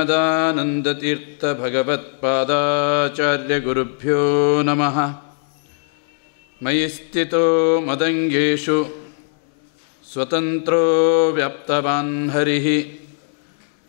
श्रीमदानन्दतीर्थभगवत्पादाचार्यगुरुभ्यो नमः। मयि स्थितो मदङ्गेषु स्वतन्त्रो व्याप्तवान् हरिः।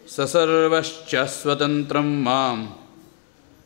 ससर्वश्च स्वतन्त्रं माँ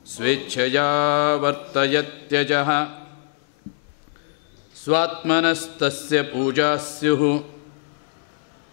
स्वेच्छया वर्तयत्यजः। स्वात्मनस्तस्य पूजा स्युः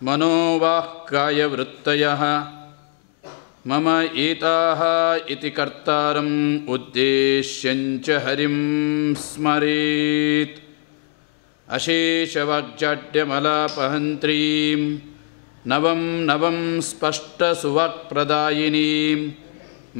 मनोवाक्कायवृत्तयः। मम एताः इति कर्तारम् उद्देश्यञ्च हरिं स्मरेत्। अशेषवाग्जाड्यमलापहन्त्रीं नवं नवं स्पष्टसुवाक्प्रदायिनीं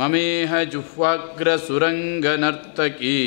ममेह जुह्वाग्रसुरङ्गनर्तकी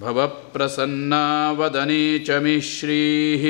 भवप्रसन्ना वदने च मे श्रीः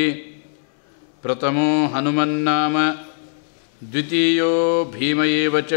प्रथमो हनुमन्नाम द्वितीयो भीम एव च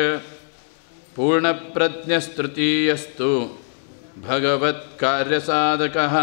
पूर्णप्रज्ञस्तृतीयस्तु। भगवत्कार्यसाधकः।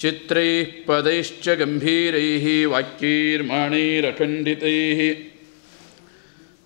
चित्रैः पदैश्च गम्भीरैः वाक्यैर्माणैरखण्डितैः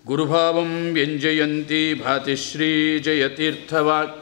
गुरुभावं व्यञ्जयन्ती भाति श्रीजयतीर्थवाक्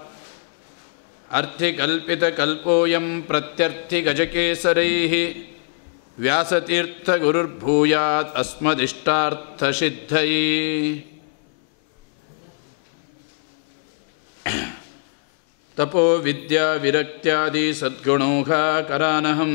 अर्थिकल्पितकल्पोऽयं प्रत्यर्थिगजकेसरैः। व्यासतीर्थगुरुर्भूयात् अस्मदिष्टार्थसिद्धये तपो विद्याविरक्त्यादि सद्गुणौघाकरानहं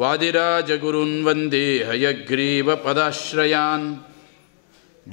वादिराजगुरून् वन्दे हयग्रीवपदाश्रयान्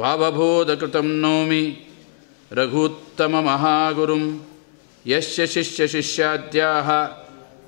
भावबोधकृतं नौमि रघूत्तममहागुरुं यस्य शिष्यशिष्याद्याः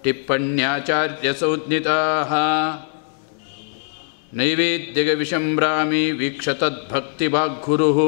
टिप्पण्याचार्यसंज्ञिताः नैवेद्यगविशम्भ्रामि वीक्षतद्भक्तिवाग्गुरुः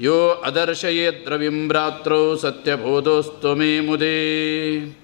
यो अदर्शयेद्रविम्रात्रौ सत्यबोधोऽस्तु मे मुदे।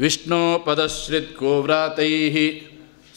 विष्णोपदश्रित्गोव्रातैः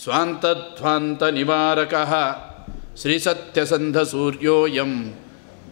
स्वान्तध्वान्तनिवारकः श्रीसत्यसन्धसूर्योऽयं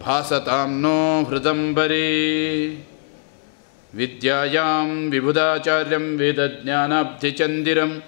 भासतां नो हृदम्बरे। विद्यायां विबुधाचार्यं वेदज्ञानाब्धिचन्दिरं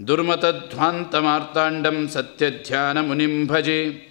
दुर्मतध्वान्तमार्ताण्डं सत्यध्यानमुनिं भजे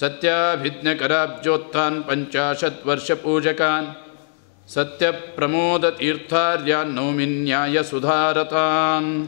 सत्याभिज्ञकराब्जोत्थान् पञ्चाशद्वर्षपूजकान् सत्यप्रमोदतीर्थार्यान् नौमि न्यायसुधारतान्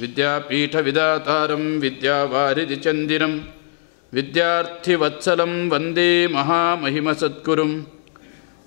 विद्यापीठविदातारं विद्यावारिधिचन्दिरं। विद्यार्थिवत्सलं वन्दे महामहिमसद्गुरुम्।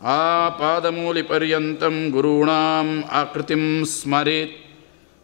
आपादमूलिपर्यन्तं गुरूणाम् आकृतिं स्मरेत्।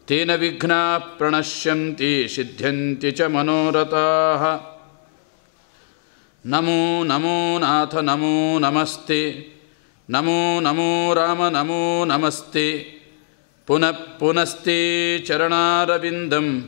तेन विघ्नाः प्रणश्यन्ति सिद्ध्यन्ति च मनोरथाः नमो नमो नाथ नमो नमस्ते। नमो नमो राम नमो नमस्ते। पुनः पुनस्ते चरणारविन्दं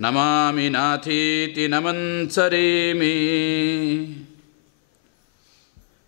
नमामि नाथीति नमन्सरेमि।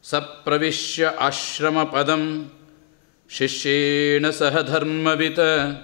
सप्रविश्य आश्रमपदं शिष्येण सह धर्मवित्।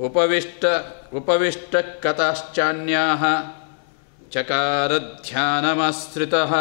उपविष्ट उपविष्टकथाश्चान्याः ಚಕಾರಧ್ಯಾನಮಾಶ್ರಿತಃ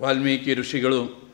ವಾಲ್ಮೀಕಿ ಋಷಿಗಳು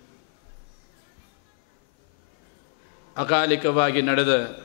ಅಕಾಲಿಕವಾಗಿ ನಡೆದ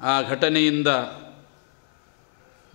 ಆ ಘಟನೆಯಿಂದ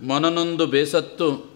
ಮನನೊಂದು ಬೇಸತ್ತು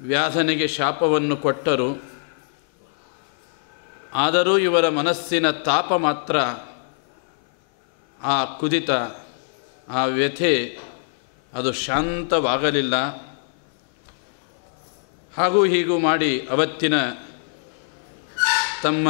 ವ್ಯಾಸನಿಗೆ ಶಾಪವನ್ನು ಕೊಟ್ಟರು. ಆದರೂ ಇವರ ಮನಸ್ಸಿನ ತಾಪ ಮಾತ್ರ ಆ ಕುದಿತ, ಆ ವ್ಯಥೆ ಅದು ಶಾಂತವಾಗಲಿಲ್ಲ. ಹಾಗೂ ಹೀಗೂ ಮಾಡಿ ಅವತ್ತಿನ ತಮ್ಮ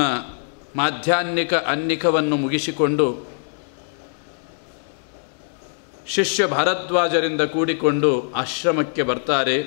ಮಾಧ್ಯಾನ್ನಿಕ ಅನ್ನಿಕವನ್ನು ಮುಗಿಸಿಕೊಂಡು ಶಿಷ್ಯ ಭಾರದ್ವಾಜರಿಂದ ಕೂಡಿಕೊಂಡು ಆಶ್ರಮಕ್ಕೆ ಬರ್ತಾರೆ.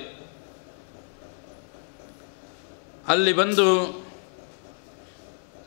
ಅಲ್ಲಿ ಬಂದು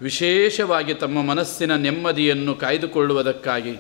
ವಿಶೇಷವಾಗಿ ತಮ್ಮ ಮನಸ್ಸಿನ ನೆಮ್ಮದಿಯನ್ನು ಕಾಯ್ದುಕೊಳ್ಳುವುದಕ್ಕಾಗಿ.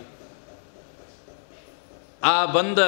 ಆ ಬಂದ,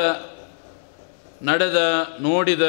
ನಡೆದ, ನೋಡಿದ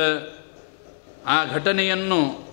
ಆ ಘಟನೆಯನ್ನು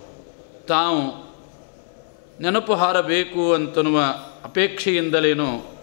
ತಾವು ನೆನಪು ಹಾರಬೇಕು ಅಂತನ್ನುವ ಅಪೇಕ್ಷೆಯಿಂದಲೇನೋ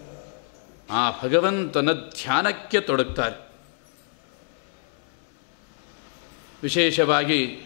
ಆ ಭಗವಂತನ ಧ್ಯಾನಕ್ಕೆ ತೊಡಗ್ತಾರೆ. ವಿಶೇಷವಾಗಿ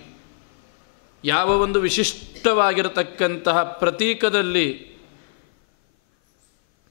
ಯಾವ ಒಂದು ವಿಶಿಷ್ಟವಾಗಿರತಕ್ಕಂತಹ ಪ್ರತೀಕದಲ್ಲಿ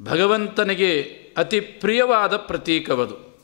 ಭಗವಂತನಿಗೆ ಅತಿ ಪ್ರಿಯವಾದ ಪ್ರತೀಕವದು.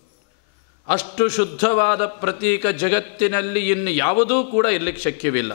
ಅಷ್ಟು ಶುದ್ಧವಾದ ಪ್ರತೀಕ ಜಗತ್ತಿನಲ್ಲಿ ಇನ್ನು ಯಾವುದೂ ಕೂಡ ಇರಲಿಕ್ಕೆ ಶಕ್ಯವಿಲ್ಲ.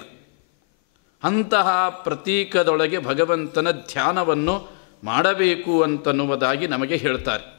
ಅಂತಹ ಪ್ರತೀಕದೊಳಗೆ ಭಗವಂತನ ಧ್ಯಾನವನ್ನು ಮಾಡಬೇಕು ಅಂತನ್ನುವುದಾಗಿ ನಮಗೆ ಹೇಳ್ತಾರೆ.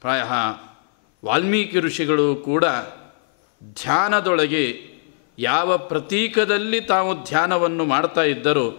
ಪ್ರಾಯ ವಾಲ್ಮೀಕಿ ಋಷಿಗಳು ಕೂಡ ಧ್ಯಾನದೊಳಗೆ ಯಾವ ಪ್ರತೀಕದಲ್ಲಿ ತಾವು ಧ್ಯಾನವನ್ನು ಮಾಡ್ತಾ ಇದ್ದರೋ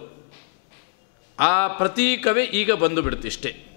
ಆ ಪ್ರತೀಕವೇ ಈಗ ಬಂದು ಬಿಡ್ತಿಷ್ಟೆ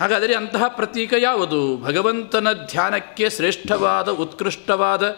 ಹಾಗಾದರೆ ಅಂತಹ ಪ್ರತೀಕ ಯಾವುದು? ಭಗವಂತನ ಧ್ಯಾನಕ್ಕೆ ಶ್ರೇಷ್ಠವಾದ, ಉತ್ಕೃಷ್ಟವಾದ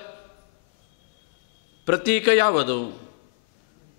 ಪ್ರತೀಕ ಯಾವುದು?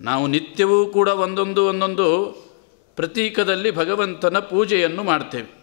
ನಾವು ನಿತ್ಯವೂ ಕೂಡ ಒಂದೊಂದು ಒಂದೊಂದು ಪ್ರತೀಕದಲ್ಲಿ ಭಗವಂತನ ಪೂಜೆಯನ್ನು ಮಾಡ್ತೇವೆ.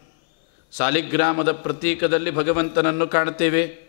ಸಾಲಿಗ್ರಾಮದ ಪ್ರತೀಕದಲ್ಲಿ ಭಗವಂತನನ್ನು ಕಾಣ್ತೇವೆ.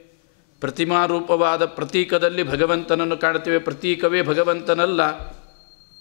ಪ್ರತಿಮಾರೂಪವಾದ ಪ್ರತೀಕದಲ್ಲಿ ಭಗವಂತನನ್ನು ಕಾಣ್ತೇವೆ ಪ್ರತೀಕವೇ ಭಗವಂತನಲ್ಲ.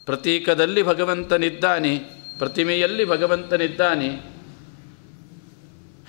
ಪ್ರತೀಕದಲ್ಲಿ ಭಗವಂತನಿದ್ದಾನೆ. ಪ್ರತಿಮೆಯಲ್ಲಿ ಭಗವಂತನಿದ್ದಾನೆ.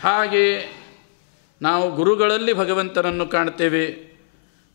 ಹಾಗೆ ನಾವು ಗುರುಗಳಲ್ಲಿ ಭಗವಂತನನ್ನು ಕಾಣ್ತೇವೆ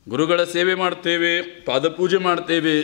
ಗುರುಗಳ ಸೇವೆ ಮಾಡ್ತೇವೆ ಪಾದಪೂಜೆ ಮಾಡ್ತೇವೆ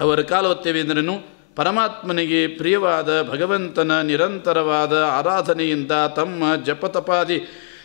ಅವರ ಕಾಲ ಒತ್ತೇವೆ ಅಂದ್ರೂ ಪರಮಾತ್ಮನಿಗೆ ಪ್ರಿಯವಾದ ಭಗವಂತನ ನಿರಂತರವಾದ ಆರಾಧನೆಯಿಂದ ತಮ್ಮ ಜಪತಪಾದಿ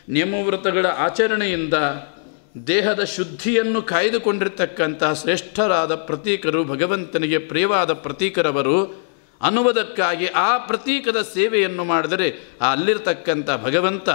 ನಿಯಮವ್ರತಗಳ ಆಚರಣೆಯಿಂದ ದೇಹದ ಶುದ್ಧಿಯನ್ನು ಕಾಯ್ದುಕೊಂಡಿರ್ತಕ್ಕಂತಹ ಶ್ರೇಷ್ಠರಾದ ಪ್ರತೀಕರು, ಭಗವಂತನಿಗೆ ಪ್ರಿಯವಾದ ಪ್ರತೀಕರವರು ಅನ್ನುವುದಕ್ಕಾಗಿ ಆ ಪ್ರತೀಕದ ಸೇವೆಯನ್ನು ಮಾಡಿದರೆ ಆ ಅಲ್ಲಿರ್ತಕ್ಕಂಥ ಭಗವಂತ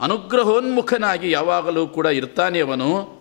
ಅನುಗ್ರಹೋನ್ಮುಖನಾಗಿ ಯಾವಾಗಲೂ ಕೂಡ ಇರ್ತಾನೆ ಅವನು.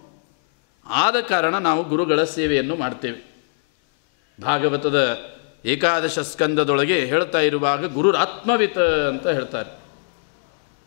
ಆದ ಕಾರಣ ನಾವು ಗುರುಗಳ ಸೇವೆಯನ್ನು ಮಾಡ್ತೇವೆ. ಭಾಗವತದ ಏಕಾದಶ ಸ್ಕಂದದೊಳಗೆ ಹೇಳ್ತಾ ಇರುವಾಗ ಗುರುರಾತ್ಮವಿತ ಅಂತ ಹೇಳ್ತಾರೆ.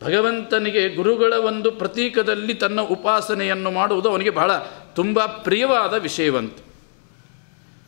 ಭಗವಂತನಿಗೆ ಗುರುಗಳ ಒಂದು ಪ್ರತೀಕದಲ್ಲಿ ತನ್ನ ಉಪಾಸನೆಯನ್ನು ಮಾಡುವುದು ಅವನಿಗೆ ಬಹಳ ತುಂಬ ಪ್ರಿಯವಾದ ವಿಷಯವಂತ.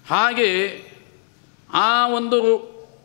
ಹಾಗೆ ಆ ಒಂದು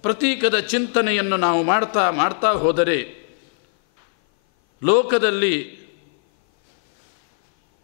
ಪ್ರತೀಕದ ಚಿಂತನೆಯನ್ನು ನಾವು ಮಾಡ್ತಾ ಮಾಡ್ತಾ ಹೋದರೆ ಲೋಕದಲ್ಲಿ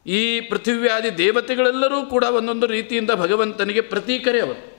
ಈ ಪೃಥಿವ್ಯಾದಿ ದೇವತೆಗಳೆಲ್ಲರೂ ಕೂಡ ಒಂದೊಂದು ರೀತಿಯಿಂದ ಭಗವಂತನಿಗೆ ಪ್ರತೀಕರೇ ಅವರು.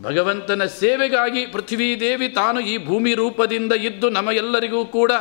ಭಗವಂತನ ಸೇವೆಗಾಗಿ ಪೃಥ್ವೀ ದೇವಿ ತಾನು ಈ ಭೂಮಿ ರೂಪದಿಂದ ಇದ್ದು ನಮಗೆಲ್ಲರಿಗೂ ಕೂಡ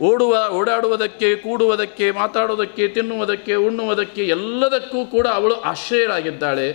ಓಡುವ, ಓಡಾಡುವುದಕ್ಕೆ, ಕೂಡುವುದಕ್ಕೆ, ಮಾತಾಡುವುದಕ್ಕೆ, ತಿನ್ನುವುದಕ್ಕೆ, ಉಣ್ಣುವುದಕ್ಕೆ ಎಲ್ಲದಕ್ಕೂ ಕೂಡ ಅವಳು ಆಶ್ರಯರಾಗಿದ್ದಾಳೆ.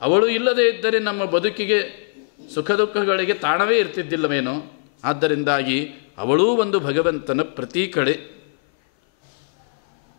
ಅವಳು ಇಲ್ಲದೇ ಇದ್ದರೆ ನಮ್ಮ ಬದುಕಿಗೆ ಸುಖ ದುಃಖಗಳಿಗೆ ತಾಣವೇ ಇರ್ತಿದ್ದಿಲ್ಲವೇನೋ? ಆದ್ದರಿಂದಾಗಿ ಅವಳೂ ಒಂದು ಭಗವಂತನ ಪ್ರತೀಕಳೆ.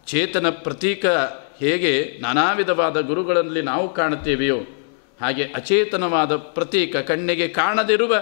ಚೇತನ ಪ್ರತೀಕ ಹೇಗೆ ನಾನಾ ವಿಧವಾದ ಗುರುಗಳಲ್ಲಿ ನಾವು ಕಾಣುತ್ತೇವೆಯೋ ಹಾಗೆ ಅಚೇತನವಾದ ಪ್ರತೀಕ ಕಣ್ಣಿಗೆ ಕಾಣದಿರುವ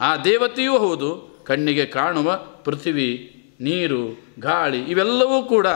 ಆ ದೇವತೆಯೂ ಹೌದು, ಕಣ್ಣಿಗೆ ಕಾಣುವ ಪೃಥ್ವಿ, ನೀರು, ಗಾಳಿ ಇವೆಲ್ಲವೂ ಕೂಡ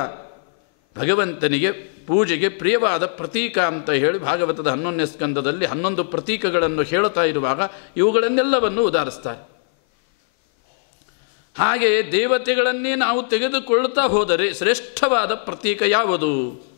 ಭಗವಂತನಿಗೆ ಪೂಜೆಗೆ ಪ್ರಿಯವಾದ ಪ್ರತೀಕ ಅಂತ ಹೇಳಿ ಭಾಗವತದ ಹನ್ನೊಂದನೇ ಸ್ಕಂದದಲ್ಲಿ ಹನ್ನೊಂದು ಪ್ರತೀಕಗಳನ್ನು ಹೇಳುತ್ತಾ ಇರುವಾಗ ಇವುಗಳನ್ನೆಲ್ಲವನ್ನು ಉದಾಹರಿಸ್ತಾರೆ. ಹಾಗೆ ದೇವತೆಗಳನ್ನೇ ನಾವು ತೆಗೆದುಕೊಳ್ಳುತ್ತಾ ಹೋದರೆ ಶ್ರೇಷ್ಠವಾದ ಪ್ರತೀಕ ಯಾವುದು?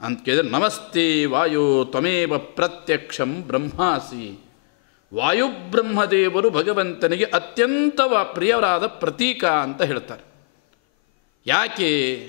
ಅಂತ ಕೇಳಿದ್ರೆ, ನಮಸ್ತೆ ವಾಯು ತ್ವಮೇವ ಪ್ರತ್ಯಕ್ಷಂ ಬ್ರಹ್ಮಾಸಿ. ವಾಯುಬ್ರಹ್ಮದೇವರು ಭಗವಂತನಿಗೆ ಅತ್ಯಂತ ಪ್ರಿಯರಾದ ಪ್ರತೀಕ ಅಂತ ಹೇಳ್ತಾರೆ. ಯಾಕೆ?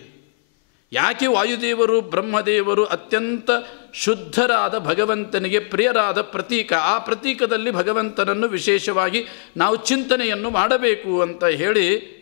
ಯಾಕೆ ವಾಯುದೇವರು, ಬ್ರಹ್ಮದೇವರು ಅತ್ಯಂತ ಶುದ್ಧರಾದ ಭಗವಂತನಿಗೆ ಪ್ರಿಯರಾದ ಪ್ರತೀಕ? ಆ ಪ್ರತೀಕದಲ್ಲಿ ಭಗವಂತನನ್ನು ವಿಶೇಷವಾಗಿ ನಾವು ಚಿಂತನೆಯನ್ನು ಮಾಡಬೇಕು ಅಂತ ಹೇಳಿ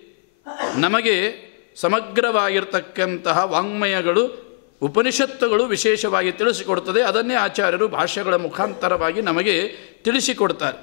ನಮಗೆ ಸಮಗ್ರವಾಗಿರ್ತಕ್ಕಂತಹ ವಾಂಗ್ಮಯಗಳು ಉಪನಿಷತ್ತುಗಳು ವಿಶೇಷವಾಗಿ ತಿಳಿಸಿಕೊಡ್ತದೆ, ಅದನ್ನೇ ಆಚಾರ್ಯರು ಭಾಷೆಗಳ ಮುಖಾಂತರವಾಗಿ ನಮಗೆ ತಿಳಿಸಿಕೊಡ್ತಾರೆ.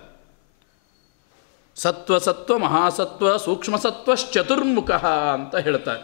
ಸತ್ವ ಸತ್ವ ಮಹಾಸತ್ವ ಸೂಕ್ಷ್ಮಸತ್ವ ಚತುರ್ಮುಖ ಅಂತ ಹೇಳ್ತಾರೆ.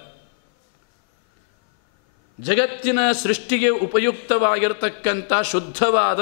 ಜಗತ್ತಿನ ಸೃಷ್ಟಿಗೆ ಉಪಯುಕ್ತವಾಗಿರತಕ್ಕಂಥ ಶುದ್ಧವಾದ,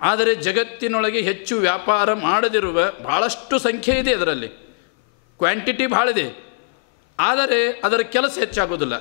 ಆದರೆ ಜಗತ್ತಿನೊಳಗೆ ಹೆಚ್ಚು ವ್ಯಾಪಾರ ಮಾಡದಿರುವ ಭಾಳಷ್ಟು ಸಂಖ್ಯೆ ಇದೆ ಅದರಲ್ಲಿ. ಕ್ವಾಂಟಿಟಿ ಭಾಳಿದೆ ಆದರೆ ಅದರ ಕೆಲಸ ಹೆಚ್ಚಾಗೋದಿಲ್ಲ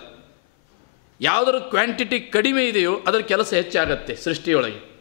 ಯಾವುದರ ಕ್ವಾಂಟಿಟಿ ಕಡಿಮೆ ಇದೆಯೋ ಅದರ ಕೆಲಸ ಹೆಚ್ಚಾಗತ್ತೆ ಸೃಷ್ಟಿಯೊಳಗೆ.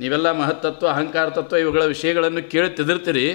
ನೀವೆಲ್ಲ ಮಹತ್ತತ್ವ, ಅಹಂಕಾರ ತತ್ವ ಇವುಗಳ ವಿಷಯಗಳನ್ನು ಕೇಳಿ ತೆದಿರ್ತೀರಿ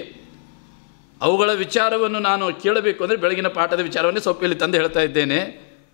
ಅವುಗಳ ವಿಚಾರವನ್ನು ನಾನು ಕೇಳಬೇಕು ಅಂದರೆ ಬೆಳಗಿನ ಪಾಠದ ವಿಚಾರವನ್ನೇ ಸ್ವಲ್ಪ ಇಲ್ಲಿ ತಂದು ಹೇಳ್ತಾ ಇದ್ದೇನೆ.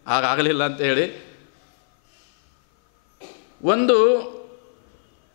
ಆಗ ಆಗಲಿಲ್ಲ ಅಂತ ಹೇಳಿ. ಒಂದು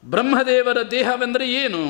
ಬ್ರಹ್ಮದೇವರ ದೇಹವೆಂದರೆ ಏನು?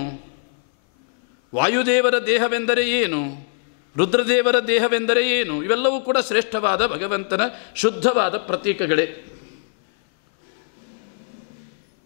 ವಾಯುದೇವರ ದೇಹವೆಂದರೆ ಏನು? ರುದ್ರದೇವರ ದೇಹವೆಂದರೆ ಏನು? ಇವೆಲ್ಲವೂ ಕೂಡ ಶ್ರೇಷ್ಠವಾದ ಭಗವಂತನ ಶುದ್ಧವಾದ ಪ್ರತೀಕಗಳೇ.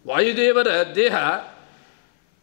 ವಾಯುದೇವರ ದೇಹ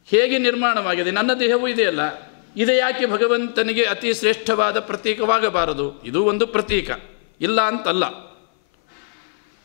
ಹೇಗೆ ನಿರ್ಮಾಣವಾಗಿದೆ? ನನ್ನ ದೇಹವೂ ಇದೆಯಲ್ಲ ಇದೆ ಯಾಕೆ ಭಗವಂತನಿಗೆ ಅತಿ ಶ್ರೇಷ್ಠವಾದ ಪ್ರತೀಕವಾಗಬಾರದು? ಇದು ಒಂದು ಪ್ರತೀಕ. ಇಲ್ಲ ಅಂತಲ್ಲ.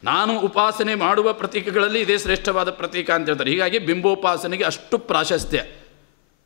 ನಾನು ಉಪಾಸನೆ ಮಾಡುವ ಪ್ರತೀಕಗಳಲ್ಲಿ ಇದೇ ಶ್ರೇಷ್ಠವಾದ ಪ್ರತೀಕ ಅಂತ ಹೇಳ್ತಾರೆ. ಹೀಗಾಗಿ ಬಿಂಬೋಪಾಸನೆಗೆ ಅಷ್ಟು ಪ್ರಾಶಸ್ತ್ಯ.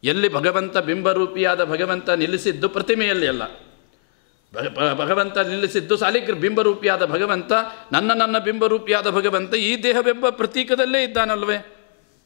ಎಲ್ಲಿ ಭಗವಂತ ಬಿಂಬರೂಪಿಯಾದ ಭಗವಂತ ನಿಲ್ಲಿಸಿದ್ದು ಪ್ರತಿಮೆಯಲ್ಲಿ ಅಲ್ಲ. ಭಗ- ಭಗವಂತ ನಿಲ್ಲಿಸಿದ್ದು ಸಾಲಿಗ್ರ, ಬಿಂಬರೂಪಿಯಾದ ಭಗವಂತ, ನನ್ನ ನನ್ನ ಬಿಂಬರೂಪಿಯಾದ ಭಗವಂತ ಈ ದೇಹವೆಂಬ ಪ್ರತೀಕದಲ್ಲೇ ಇದ್ದಾನಲ್ವೇ?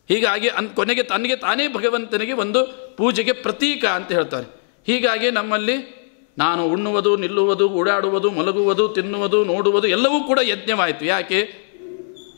ಹೀಗಾಗಿ ಅನ್, ಕೊನೆಗೆ ತನಗೆ ತಾನೇ ಭಗವಂತನಿಗೆ ಒಂದು ಪೂಜೆಗೆ ಪ್ರತೀಕ ಅಂತ ಹೇಳ್ತಾರೆ. ಹೀಗಾಗಿ ನಮ್ಮಲ್ಲಿ ನಾನು ಉಣ್ಣುವುದು, ನಿಲ್ಲುವುದು, ಓಡಾಡುವುದು, ಮಲಗುವುದು, ತಿನ್ನುವುದು, ನೋಡುವುದು ಎಲ್ಲವೂ ಕೂಡ ಯಜ್ಞವಾಯಿತು. ಯಾಕೆ?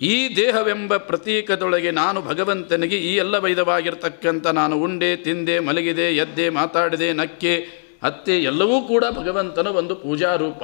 ಈ ದೇಹವೆಂಬ ಪ್ರತೀಕದೊಳಗೆ ನಾನು ಭಗವಂತನಿಗೆ ಈ ಎಲ್ಲ ವೈದವಾಗಿರ್ತಕ್ಕಂಥ ನಾನು ಉಂಡೆ, ತಿಂದೆ, ಮಲಗಿದೆ, ಎದ್ದೆ, ಮಾತಾಡಿದೆ, ನಕ್ಕೆ, ಅತ್ತೆ ಎಲ್ಲವೂ ಕೂಡ ಭಗವಂತನ ಒಂದು ಪೂಜಾ ರೂಪ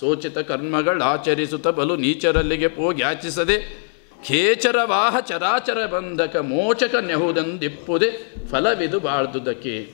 ಸೋಚಿತ ಕರ್ಮಗಳಾಚರಿಸುತ್ತ ಬಲು ನೀಚರಲ್ಲಿಗೆ ಪೋಗ್ಯಾಚಿಸದೆ ಖೇಚರವಾಹ ಚರಾಚರ ಬಂಧಕ ಮೋಚಕ ನೆಹುದಂದಿಪ್ಪುದೆ ಫಲವಿದು ಬಾಳ್ದುದಕ್ಕೆ.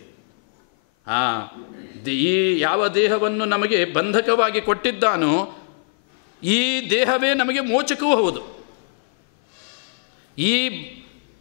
ಆ ಈ ಯಾವ ದೇಹವನ್ನು ನಮಗೆ ಬಂಧಕವಾಗಿ ಕೊಟ್ಟಿದ್ದಾನೋ ಈ ದೇಹವೇ ನಮಗೆ ಮೋಚಕವೂ ಹೌದು. ಈ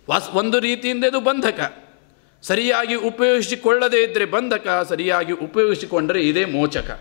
ವಾಸ್ ಒಂದು ರೀತಿಯಿಂದ ಇದು ಬಂಧಕ. ಸರಿಯಾಗಿ ಉಪಯೋಗಿಸಿಕೊಳ್ಳದೇ ಇದ್ದರೆ ಬಂಧಕ, ಸರಿಯಾಗಿ ಉಪಯೋಗಿಸಿಕೊಂಡರೆ ಇದೇ ಮೋಚಕ.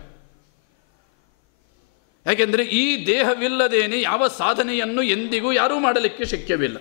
ಯಾಕೆಂದರೆ ಈ ದೇಹವಿಲ್ಲದೇನೆ ಯಾವ ಸಾಧನೆಯನ್ನು ಎಂದಿಗೂ ಯಾರೂ ಮಾಡಲಿಕ್ಕೆ ಶಕ್ಯವಿಲ್ಲ.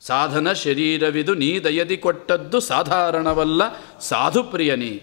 ಸಾಧನ ಶರೀರವಿದು ನೀ ದಯದಿ ಕೊಟ್ಟದ್ದು ಸಾಧಾರಣವಲ್ಲ, ಸಾಧು ಪ್ರಿಯನೇ.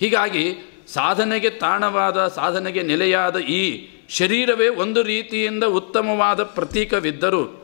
ಹೀಗಾಗಿ ಸಾಧನೆಗೆ ತಾಣವಾದ, ಸಾಧನೆಗೆ ನೆಲೆಯಾದ ಈ ಶರೀರವೇ ಒಂದು ರೀತಿಯಿಂದ ಉತ್ತಮವಾದ ಪ್ರತೀಕವಿದ್ದರೂ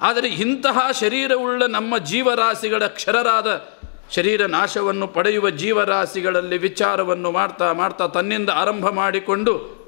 ಆದರೆ ಇಂತಹ ಶರೀರವುಳ್ಳ ನಮ್ಮ ಜೀವರಾಶಿಗಳ ಕ್ಷರರಾದ ಶರೀರ ನಾಶವನ್ನು ಪಡೆಯುವ ಜೀವರಾಶಿಗಳಲ್ಲಿ ವಿಚಾರವನ್ನು ಮಾಡ್ತಾ ಮಾಡ್ತಾ ತನ್ನಿಂದ ಆರಂಭ ಮಾಡಿಕೊಂಡು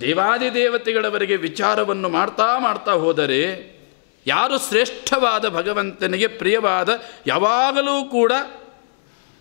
ದೇವಾದಿದೇವತೆಗಳವರೆಗೆ ವಿಚಾರವನ್ನು ಮಾಡ್ತಾ ಮಾಡ್ತಾ ಹೋದರೆ ಯಾರು ಶ್ರೇಷ್ಠವಾದ ಭಗವಂತನಿಗೆ ಪ್ರಿಯವಾದ ಯಾವಾಗಲೂ ಕೂಡ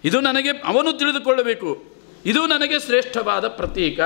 ಇದು ನನಗೆ ಅವನು ತಿಳಿದುಕೊಳ್ಳಬೇಕು. ಇದು ನನಗೆ ಶ್ರೇಷ್ಠವಾದ ಪ್ರತೀಕ.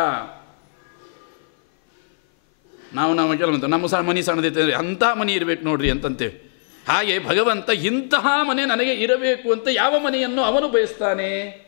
ನಾವು ನಾವು ಕೆಲವಂತ ನಮ್ಮ ಸಹ ಮನೆ ಸಣ್ಣದಿರ್ತೇವೆ ಅಂತಹ ಮನೆ ಇರಬೇಕು ನೋಡ್ರಿ ಅಂತಂತೇವೆ ಹಾಗೆ ಭಗವಂತ ಇಂತಹ ಮನೆ ನನಗೆ ಇರಬೇಕು ಅಂತ ಯಾವ ಮನೆಯನ್ನು ಅವನು ಬಯಸ್ತಾನೆ?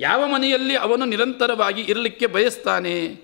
ಯಾವ ಮನೆಯಲ್ಲಿ ಅವನು ನಿರಂತರವಾಗಿ ಇರಲಿಕ್ಕೆ ಬಯಸ್ತಾನೆ?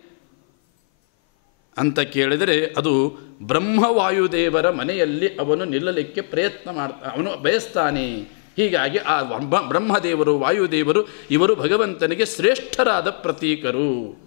ಅಂತ ಕೇಳಿದರೆ ಅದು ಬ್ರಹ್ಮವಾಯುದೇವರ ಮನೆಯಲ್ಲಿ ಅವನು ನಿಲ್ಲಲಿಕ್ಕೆ ಪ್ರಯತ್ನ ಮಾಡ್ತಾ ಅವನು ಬಯಸ್ತಾನೆ. ಹೀಗಾಗಿ ಆ ಬ್ರಹ್ಮ, ಬ್ರಹ್ಮದೇವರು, ವಾಯುದೇವರು, ಇವರು ಭಗವಂತನಿಗೆ ಶ್ರೇಷ್ಠರಾದ ಪ್ರತೀಕರು.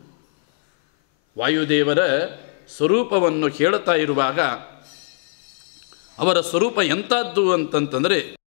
ವಾಯುದೇವರ ಸ್ವರೂಪವನ್ನು ಹೇಳುತ್ತಾ ಇರುವಾಗ ಅವರ ಸ್ವರೂಪ ಎಂಥದ್ದು ಅಂತಂತಂದರೆ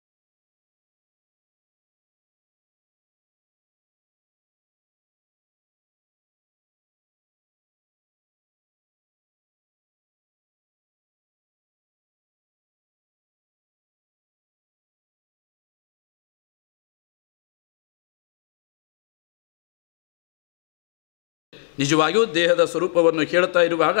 ನಿಜವಾಗಿಯೂ ದೇಹದ ಸ್ವರೂಪವನ್ನು ಹೇಳ್ತಾ ಇರುವಾಗ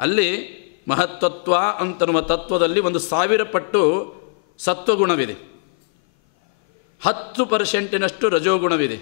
ಅಲ್ಲಿ ಮಹತ್ತತ್ವ ಅಂತನ್ನುವ ತತ್ವದಲ್ಲಿ ಒಂದು ಸಾವಿರ ಪಟ್ಟು ಸತ್ವಗುಣವಿದೆ. ಹತ್ತು ಪರ್ಸೆಂಟಿನಷ್ಟು ರಜೋಗುಣವಿದೆ.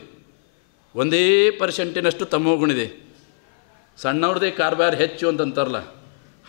ಒಂದೇ ಪರ್ಸೆಂಟಿನಷ್ಟು ತಮೋಗುಣಿದೆ. ಸಣ್ಣವ್ರದೇ ಕಾರ್ಬಾರ್ ಹೆಚ್ಚು ಅಂತಂತಾರಲ್ಲ.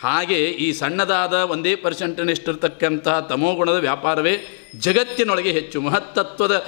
ಹಾಗೆ ಈ ಸಣ್ಣದಾದ ಒಂದೇ ಪರ್ಸೆಂಟಿನಷ್ಟಿರ್ತಕ್ಕಂತಹ ತಮೋಗುಣದ ವ್ಯಾಪಾರವೇ ಜಗತ್ತಿನೊಳಗೆ ಹೆಚ್ಚು. ಮಹತ್ತತ್ವದ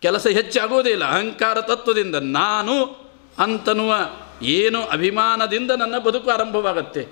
ಕೆಲಸ ಹೆಚ್ಚಾಗುವುದೇ ಇಲ್ಲ. ಅಹಂಕಾರ ತತ್ವದಿಂದ ನಾನು ಅಂತನ್ನುವ ಏನು ಅಭಿಮಾನದಿಂದ ನನ್ನ ಬದುಕು ಆರಂಭವಾಗತ್ತೆ?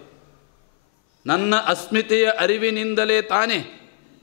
ನನ್ನ ಅಸ್ಮಿತೆಯ ಅರಿವಿನಿಂದಲೇ ತಾನೇ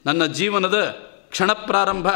ನನ್ನ ಜೀವನದ ಕ್ಷಣ ಪ್ರಾರಂಭ.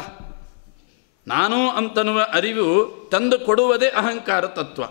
ನಾನು ಅಂತನ್ನುವ ಅರಿವು ತಂದು ಕೊಡುವುದೇ ಅಹಂಕಾರ ತತ್ವ.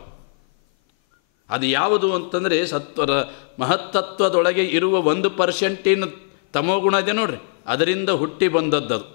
ಅದು ಯಾವುದು ಅಂತಂದರೆ ಸತ್ವರ ಮಹತ್ತತ್ವದೊಳಗೆ ಇರುವ ಒಂದು ಪರ್ಸೆಂಟಿನ ತಮೋಗುಣ ಇದೆ ನೋಡ್ರಿ, ಅದರಿಂದ ಹುಟ್ಟಿ ಬಂದದ್ದದು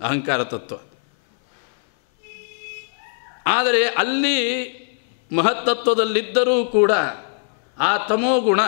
ಅಹಂಕಾರ ತತ್ವ. ಆದರೆ ಅಲ್ಲಿ ಮಹತ್ತತ್ವದಲ್ಲಿದ್ದರೂ ಕೂಡ ಆ ತಮೋಗುಣ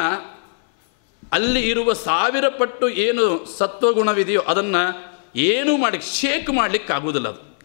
ಅಲ್ಲಿ ಇರುವ ಸಾವಿರ ಪಟ್ಟು ಏನು ಸತ್ವಗುಣವಿದೆಯೋ ಅದನ್ನು ಏನೂ ಮಾಡಿ ಶೇಕ್ ಮಾಡಲಿಕ್ಕಾಗುವುದಿಲ್ಲ ಅದು.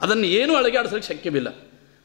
ಅದನ್ನು ಏನೂ ಅಳಗಾಡಿಸಲಿಕ್ಕೆ ಶಕ್ಯವಿಲ್ಲ.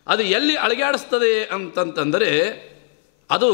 ಅದು ಎಲ್ಲಿ ಅಳಗಾಡಿಸ್ತದೆ ಅಂತಂತಂದರೆ ಅದು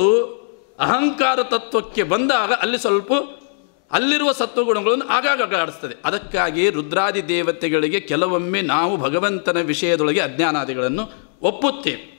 ಅಹಂಕಾರ ತತ್ವಕ್ಕೆ ಬಂದಾಗ ಅಲ್ಲಿ ಸ್ವಲ್ಪ ಅಲ್ಲಿರುವ ಸತ್ವಗುಣಗಳನ್ನು ಆಗಾಗ ಅಗಾಡಿಸ್ತದೆ ಅದಕ್ಕಾಗಿ ರುದ್ರಾದಿ ದೇವತೆಗಳಿಗೆ ಕೆಲವೊಮ್ಮೆ ನಾವು ಭಗವಂತನ ವಿಷಯದೊಳಗೆ ಅಜ್ಞಾನಾದಿಗಳನ್ನು ಒಪ್ಪುತ್ತೇವೆ.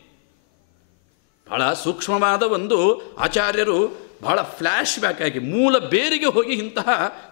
ಬಹಳ ಸೂಕ್ಷ್ಮವಾದ ಒಂದು ಆಚಾರ್ಯರು ಬಹಳ ಫ್ಲ್ಯಾಶ್ ಬ್ಯಾಕ್ ಆಗಿ ಮೂಲ ಬೇರಿಗೆ ಹೋಗಿ ಇಂತಹ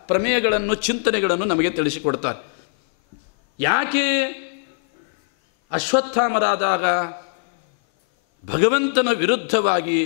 ಪ್ರಮೇಯಗಳನ್ನು, ಚಿಂತನೆಗಳನ್ನು ನಮಗೆ ತಿಳಿಸಿಕೊಡ್ತಾರೆ. ಯಾಕೆ ಅಶ್ವತ್ಥಾಮರಾದಾಗ ಭಗವಂತನ ವಿರುದ್ಧವಾಗಿ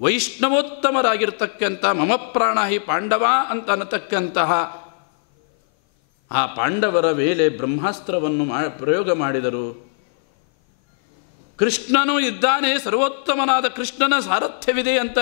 ವೈಷ್ಣವೋತ್ತಮರಾಗಿರ್ತಕ್ಕಂಥ ಮಮ ಪ್ರಾಣ ಹಿ ಪಾಂಡವ ಅಂತ ಅನ್ನತಕ್ಕಂತಹ ಆ ಪಾಂಡವರ ಮೇಲೆ ಬ್ರಹ್ಮಾಸ್ತ್ರವನ್ನು ಮಾ, ಪ್ರಯೋಗ ಮಾಡಿದರು. ಕೃಷ್ಣನು ಇದ್ದಾನೆ, ಸರ್ವೋತ್ತಮನಾದ ಕೃಷ್ಣನ ಸಾರಥ್ಯವಿದೆ ಅಂತ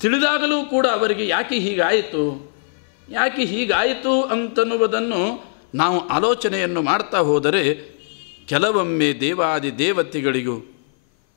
ತಿಳಿದಾಗಲೂ ಕೂಡ ಅವರಿಗೆ ಯಾಕೆ ಹೀಗಾಯಿತು? ಯಾಕೆ ಹೀಗಾಯಿತು ಅಂತನ್ನುವುದನ್ನು ನಾವು ಆಲೋಚನೆಯನ್ನು ಮಾಡ್ತಾ ಹೋದರೆ ಕೆಲವೊಮ್ಮೆ ದೇವಾದಿ ದೇವತೆಗಳಿಗೂ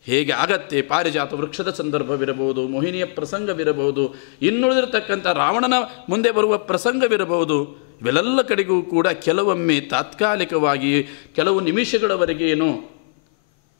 ಹೇಗೆ ಆಗತ್ತೆ? ಪಾರಿಜಾತ ವೃಕ್ಷದ ಸಂದರ್ಭವಿರಬಹುದು, ಮೋಹಿನಿಯ ಪ್ರಸಂಗವಿರಬಹುದು, ಇನ್ನುಳಿದಿರತಕ್ಕಂಥ ರಾವಣನ ಮುಂದೆ ಬರುವ ಪ್ರಸಂಗವಿರಬಹುದು. ಇವೆಲ್ಲ ಕಡೆಗೂ ಕೂಡ ಕೆಲವೊಮ್ಮೆ ತಾತ್ಕಾಲಿಕವಾಗಿ, ಕೆಲವು ನಿಮಿಷಗಳವರೆಗೇನು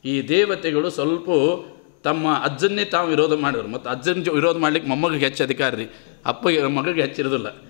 ಈ ದೇವತೆಗಳು ಸ್ವಲ್ಪ ತಮ್ಮ ಅಜ್ಜನ್ನೇ ತಾವು ವಿರೋಧ ಮಾಡಿದ್ರು. ಮತ್ತು ಅಜ್ಜನ ವಿರೋಧ ಮಾಡ್ಲಿಕ್ಕೆ ಮೊಮ್ಮಗಿಗೆ ಹೆಚ್ಚು ಅಧಿಕಾರ ರೀ. ಅಪ್ಪಗೆ ಮಗಗೆ ಹೆಚ್ಚಿರೋದಿಲ್ಲ.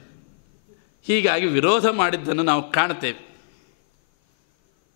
ಹೀಗಾಗಿ ವಿರೋಧ ಮಾಡಿದ್ದನ್ನು ನಾವು ಕಾಣ್ತೇವೆ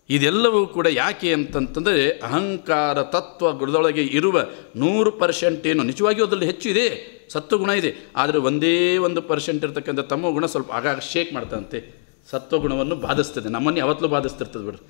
ಇದೆಲ್ಲವೂ ಕೂಡ ಯಾಕೆ ಅಂತಂತಂದರೆ ಅಹಂಕಾರ ತತ್ವ ಗುಣದೊಳಗೆ ಇರುವ ನೂರು ಪರ್ಸೆಂಟ್ ಏನು? ನಿಜವಾಗಿಯೂ ಅದರಲ್ಲಿ ಹೆಚ್ಚು ಇದೆ ಸತ್ವಗುಣ ಇದೆ. ಆದರೆ ಒಂದೇ ಒಂದು ಪರ್ಸೆಂಟ್ ಇರತಕ್ಕಂಥ ತಮ್ಮ ಗುಣ ಸ್ವಲ್ಪ ಆಗಾಗ ಶೇಕ್ ಮಾಡ್ತಂತೆ. ಸತ್ವಗುಣವನ್ನು ಬಾಧಿಸ್ತದೆ. ನಮ್ಮನ್ನು ಯಾವತ್ತಲೂ ಬಾಧಿಸ್ತಿರ್ತದೆ ಬಿಡ್ರಿ.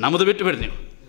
ನಮ್ಮದು ಬಿಟ್ಟು ಬಿಡ್ರಿ ನೀವು.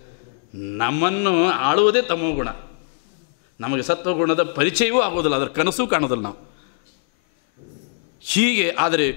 ನಮ್ಮನ್ನು ಆಳುವುದೇ ತಮೋ ಗುಣ. ನಮಗೆ ಸತ್ವಗುಣದ ಪರಿಚಯವೂ ಆಗೋದಿಲ್ಲ ಅದರ ಕನಸು ಕಾಣೋದಿಲ್ಲ ನಾವು. ಹೀಗೆ, ಆದರೆ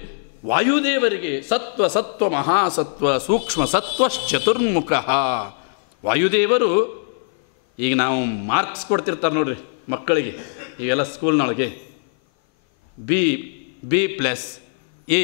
ವಾಯುದೇವರಿಗೆ ಸತ್ವ ಸತ್ವ ಮಹಾಸತ್ವ ಸೂಕ್ಷ್ಮ ಸತ್ವಶ್ಚತುರ್ಮುಖ. ವಾಯುದೇವರು, ಈಗ ನಾವು ಮಾರ್ಕ್ಸ್ ಕೊಡ್ತಿರ್ತಾರೆ ನೋಡ್ರಿ ಮಕ್ಕಳಿಗೆ ಈಗೆಲ್ಲ ಸ್ಕೂಲ್ನೊಳಗೆ B B plus A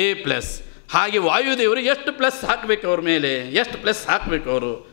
A plus ಹಾಗೆ ವಾಯುದೇವರು ಎಷ್ಟು ಪ್ಲಸ್ ಹಾಕಬೇಕು ಅವ್ರ ಮೇಲೆ? ಎಷ್ಟು ಪ್ಲಸ್ ಹಾಕಬೇಕು ಅವರು?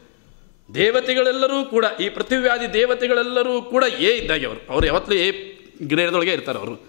ದೇವತೆಗಳೆಲ್ಲರೂ ಕೂಡ, ಈ ಪೃಥ್ವಿಯಾದಿ ದೇವತೆಗಳೆಲ್ಲರೂ ಕೂಡ ಏ ಇದ್ದಾಗೆ ಅವರು. ಅವರು ಯಾವತ್ತಲೂ ಏ ಗಿಡದೊಳಗೆ ಇರ್ತಾರೆ ಅವರು.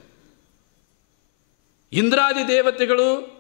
ಇಂದ್ರಾದಿ ದೇವತೆಗಳು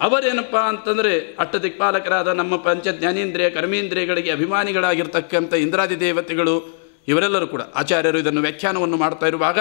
ಅವರೇನಪ್ಪ ಅಂತಂದರೆ ಅಷ್ಟದಿಕ್ಪಾಲಕರಾದ ನಮ್ಮ ಪಂಚ ಜ್ಞಾನೇಂದ್ರಿಯ ಕರ್ಮೇಂದ್ರಿಯಗಳಿಗೆ ಅಭಿಮಾನಿಗಳಾಗಿರ್ತಕ್ಕಂಥ ಇಂದ್ರಾದಿ ದೇವತೆಗಳು ಇವರೆಲ್ಲರೂ ಕೂಡ ಆಚಾರ್ಯರು ಇದನ್ನು ವ್ಯಾಖ್ಯಾನವನ್ನು ಮಾಡ್ತಾ ಇರುವಾಗ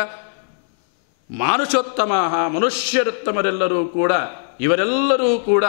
ಮಾನುಷೋತ್ತಮ, ಮನುಷ್ಯರುತ್ತಮರೆಲ್ಲರೂ ಕೂಡ ಇವರೆಲ್ಲರೂ ಕೂಡ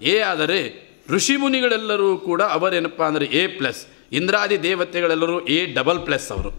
ಏ ಆದರೆ ಋಷಿಮುನಿಗಳೆಲ್ಲರೂ ಕೂಡ ಅವರೇನಪ್ಪ ಅಂದರೆ ಎ ಪ್ಲಸ್, ಇಂದ್ರಾದಿ ದೇವತೆಗಳೆಲ್ಲರೂ ಎ ಡಬಲ್ ಪ್ಲಸ್ ಅವರು.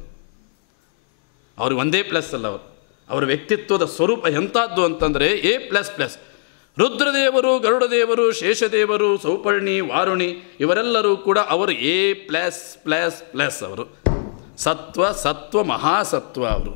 ಅವರು ಒಂದೇ ಪ್ಲಸ್ ಅಲ್ಲ ಅವರು. ಅವರ ವ್ಯಕ್ತಿತ್ವದ ಸ್ವರೂಪ ಎಂಥದ್ದು ಅಂತಂದರೆ ಎ ಪ್ಲಸ್ ಪ್ಲಸ್. ರುದ್ರದೇವರು, ಗರುಡದೇವರು, ಶೇಷದೇವರು, ಸೌಪರ್ಣಿ, ವಾರುಣಿ, ಇವರೆಲ್ಲರೂ ಕೂಡ ಅವರು ಎ ಪ್ಲಸ್ ಪ್ಲಸ್ ಪ್ಲಸ್ ಅವರು. ಸತ್ವ ಸತ್ವ ಮಹಾಸತ್ವ ಅವರು.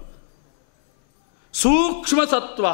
ಸೂಕ್ಷ್ಮ ಸತ್ವ.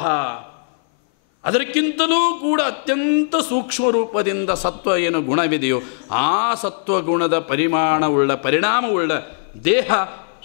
ಅದಕ್ಕಿಂತಲೂ ಕೂಡ ಅತ್ಯಂತ ಸೂಕ್ಷ್ಮ ರೂಪದಿಂದ ಸತ್ವ ಏನು ಗುಣವಿದೆಯೋ ಆ ಸತ್ವ ಗುಣದ ಪರಿಮಾಣವುಳ್ಳ, ಪರಿಣಾಮವುಳ್ಳ ದೇಹ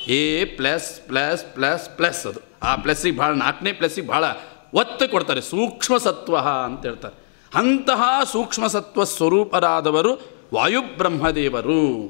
A plus plus plus plus ಅದು. ಆ ಪ್ಲಸ್ಸಿಗೆ ಭಾಳ, ನಾಲ್ಕನೇ ಪ್ಲಸ್ಸಿಗೆ ಭಾಳ ಒತ್ತು ಕೊಡ್ತಾರೆ, ಸೂಕ್ಷ್ಮ ಸತ್ವ ಅಂತ ಹೇಳ್ತಾರೆ. ಅಂತಹ ಸೂಕ್ಷ್ಮ ಸತ್ವ ಸ್ವರೂಪರಾದವರು ವಾಯುಬ್ರಹ್ಮದೇವರು.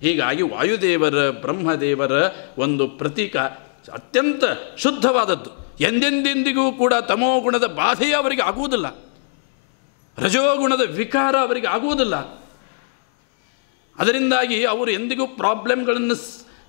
ಹೀಗಾಗಿ ವಾಯುದೇವರ ಬ್ರಹ್ಮದೇವರ ಒಂದು ಪ್ರತೀಕ ಅತ್ಯಂತ ಶುದ್ಧವಾದದ್ದು. ಎಂದೆಂದೆಂದಿಗೂ ಕೂಡ ತಮೋ ಗುಣದ ಬಾಧೆಯೇ ಅವರಿಗೆ ಆಗುವುದಿಲ್ಲ. ರಜೋಗುಣದ ವಿಕಾರ ಅವರಿಗೆ ಆಗುವುದಿಲ್ಲ. ಅದರಿಂದಾಗಿ ಅವರು ಎಂದಿಗೂ ಪ್ರಾಬ್ಲಮ್ಗಳನ್ನು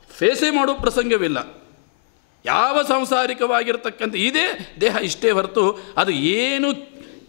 ಫೇಸೇ ಮಾಡೋ ಪ್ರಸಂಗವಿಲ್ಲ. ಯಾವ ಸಾಂಸಾರಿಕವಾಗಿರ್ತಕ್ಕಂಥ ಇದೇ ದೇಹ ಇಷ್ಟೇ ಹೊರತು ಅದು ಏನು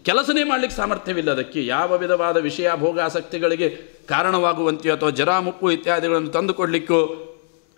ಕೆಲಸನೇ ಮಾಡಲಿಕ್ಕೆ ಸಾಮರ್ಥ್ಯವಿಲ್ಲ ಅದಕ್ಕೆ. ಯಾವ ವಿಧವಾದ ವಿಷಯ ಭೋಗಾಸಕ್ತಿಗಳಿಗೆ ಕಾರಣವಾಗುವಂತೆಯೋ ಅಥವಾ ಜರ ಮುಪ್ಪು ಇತ್ಯಾದಿಗಳನ್ನು ತಂದುಕೊಡ್ಲಿಕ್ಕೋ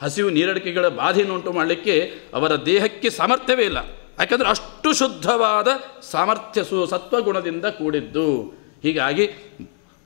ಹಸಿವು ನೀರಡಿಕೆಗಳ ಬಾಧೆಯನ್ನು ಉಂಟು ಮಾಡಲಿಕ್ಕೆ ಅವರ ದೇಹಕ್ಕೆ ಸಾಮರ್ಥ್ಯವೇ ಇಲ್ಲ. ಯಾಕಂದರೆ ಅಷ್ಟು ಶುದ್ಧವಾದ ಸಾಮರ್ಥ್ಯ ಸು ಸತ್ವಗುಣದಿಂದ ಕೂಡಿದ್ದು. ಹೀಗಾಗಿ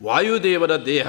ವಾಯುದೇವರ ದೇಹ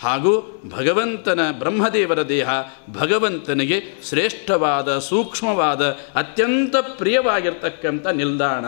ಹಾಗೂ ಭಗವಂತನ ಬ್ರಹ್ಮದೇವರ ದೇಹ ಭಗವಂತನಿಗೆ ಶ್ರೇಷ್ಠವಾದ, ಸೂಕ್ಷ್ಮವಾದ, ಅತ್ಯಂತ ಪ್ರಿಯವಾಗಿರ್ತಕ್ಕಂಥ ನಿಲ್ದಾಣ,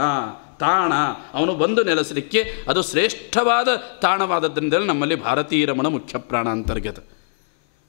ತಾಣ. ಅವನು ಬಂದು ನೆಲೆಸಲಿಕ್ಕೆ ಅದು ಶ್ರೇಷ್ಠವಾದ ತಾಣವಾದದ್ರಿಂದಲೇ ನಮ್ಮಲ್ಲಿ ಭಾರತೀಯ ರಮಣ ಮುಖ್ಯ ಪ್ರಾಣ ಅಂತರ್ಗತ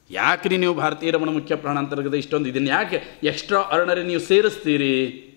ಯಾಕ್ರಿ ನೀವು ಭಾರತೀಯ ರಮಣ ಮುಖ್ಯ ಪ್ರಾಣ ಅಂತರ್ಗತ ಇಷ್ಟೊಂದು ಇದನ್ನು ಯಾಕೆ ಎಕ್ಸ್ಟ್ರಾ ಅರ್ಣರಿ ನೀವು ಸೇರಿಸ್ತೀರಿ?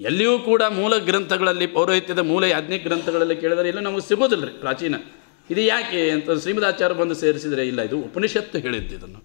ಎಲ್ಲಿಯೂ ಕೂಡ ಮೂಲ ಗ್ರಂಥಗಳಲ್ಲಿ, ಪೌರೋಹಿತ್ಯದ ಮೂಲ ಯಾಜ್ಞಿಕ ಗ್ರಂಥಗಳಲ್ಲಿ ಕೇಳಿದರೆ ಎಲ್ಲೂ ನಮಗೆ ಸಿಗೋದಿಲ್ಲ ರೀ ಪ್ರಾಚೀನ. ಇದು ಯಾಕೆ ಅಂತ ಶ್ರೀಮದಾಚಾರ್ಯ ಬಂದು ಸೇರಿಸಿದರೆ ಇಲ್ಲ, ಇದು ಉಪನಿಷತ್ತು ಹೇಳಿದ್ದು ಇದನ್ನು.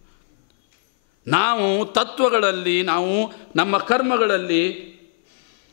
ನಾವು ತತ್ವಗಳಲ್ಲಿ, ನಾವು ನಮ್ಮ ಕರ್ಮಗಳಲ್ಲಿ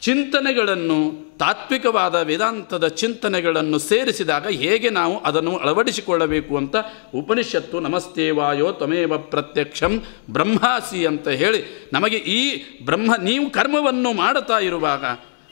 ಚಿಂತನೆಗಳನ್ನು, ತಾತ್ವಿಕವಾದ ವೇದಾಂತದ ಚಿಂತನೆಗಳನ್ನು ಸೇರಿಸಿದಾಗ ಹೇಗೆ ನಾವು ಅದನ್ನು ಅಳವಡಿಸಿಕೊಳ್ಳಬೇಕು ಅಂತ ಉಪನಿಷತ್ತು ನಮಸ್ತೆ ವಾಯೋ ತ್ವಮೇವ ಪ್ರತ್ಯಕ್ಷಂ ಬ್ರಹ್ಮಾಸಿ ಅಂತ ಹೇಳಿ ನಮಗೆ ಈ ಬ್ರಹ್ಮ ನೀವು ಕರ್ಮವನ್ನು ಮಾಡುತ್ತಾ ಇರುವಾಗ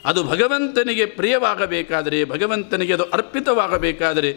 ಅದು ಭಗವಂತನಿಗೆ ಪ್ರಿಯವಾಗಬೇಕಾದರೆ, ಭಗವಂತನಿಗೆ ಅದು ಅರ್ಪಿತವಾಗಬೇಕಾದರೆ,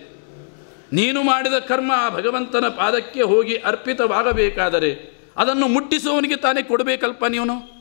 ನೀನು ಮಾಡಿದ ಕರ್ಮ ಭಗವಂತನ ಪಾದಕ್ಕೆ ಹೋಗಿ ಅರ್ಪಿತವಾಗಬೇಕಾದರೆ ಅದನ್ನು ಮುಟ್ಟಿಸುವವನಿಗೆ ತಾನೇ ಕೊಡಬೇಕಲ್ಪ ನೀನು?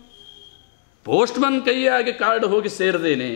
ಪೋಸ್ಟ್ಮನ್ ಕೈಯಾಗಿ ಕಾರ್ಡ್ ಹೋಗಿ ಸೇರದೇನೆ,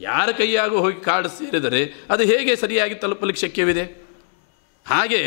ಯಾರ ಕೈಯಾಗೂ ಹೋಗಿ ಕಾರ್ಡ್ ಸೇರಿದರೆ ಅದು ಹೇಗೆ ಸರಿಯಾಗಿ ತಲುಪಲಿಕ್ಕೆ ಶಕ್ಯವಿದೆ? ಹಾಗೆ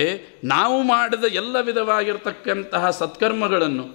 ನಾವು ಮಾಡಿದ ಎಲ್ಲ ವಿಧವಾಗಿರ್ತಕ್ಕಂತಹ ಸತ್ಕರ್ಮಗಳನ್ನು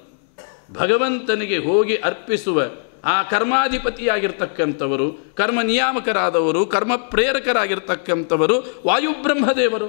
ಭಗವಂತನಿಗೆ ಹೋಗಿ ಅರ್ಪಿಸುವ ಆ ಕರ್ಮಾಧಿಪತಿಯಾಗಿರ್ತಕ್ಕಂಥವರು ಕರ್ಮ ನಿಯಾಮಕರಾದವರು ಕರ್ಮ ಪ್ರೇರಕರಾಗಿರ್ತಕ್ಕಂಥವರು ವಾಯುಬ್ರಹ್ಮದೇವರು.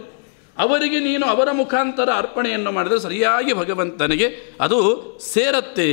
ಅವರಿಗೆ ನೀನು ಅವರ ಮುಖಾಂತರ ಅರ್ಪಣೆಯನ್ನು ಮಾಡಿದರೆ ಸರಿಯಾಗಿ ಭಗವಂತನಿಗೆ ಅದು ಸೇರತ್ತೆ.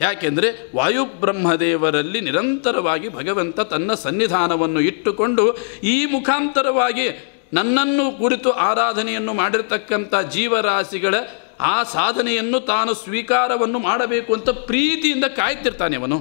ಯಾಕೆಂದರೆ ವಾಯುಬ್ರಹ್ಮದೇವರಲ್ಲಿ ನಿರಂತರವಾಗಿ ಭಗವಂತ ತನ್ನ ಸನ್ನಿಧಾನವನ್ನು ಇಟ್ಟುಕೊಂಡು ಈ ಮುಖಾಂತರವಾಗಿ ನನ್ನನ್ನು ಕುರಿತು ಆರಾಧನೆಯನ್ನು ಮಾಡಿರತಕ್ಕಂಥ ಜೀವರಾಶಿಗಳ ಆ ಸಾಧನೆಯನ್ನು ತಾನು ಸ್ವೀಕಾರವನ್ನು ಮಾಡಬೇಕು ಅಂತ ಪ್ರೀತಿಯಿಂದ ಕಾಯ್ತಿರ್ತಾನೆ ಅವನು.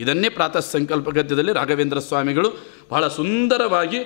ಇದನ್ನೇ ಪ್ರಾತಃ ಸಂಕಲ್ಪ ಗದ್ಯದಲ್ಲಿ ರಾಘವೇಂದ್ರ ಸ್ವಾಮಿಗಳು ಬಹಳ ಸುಂದರವಾಗಿ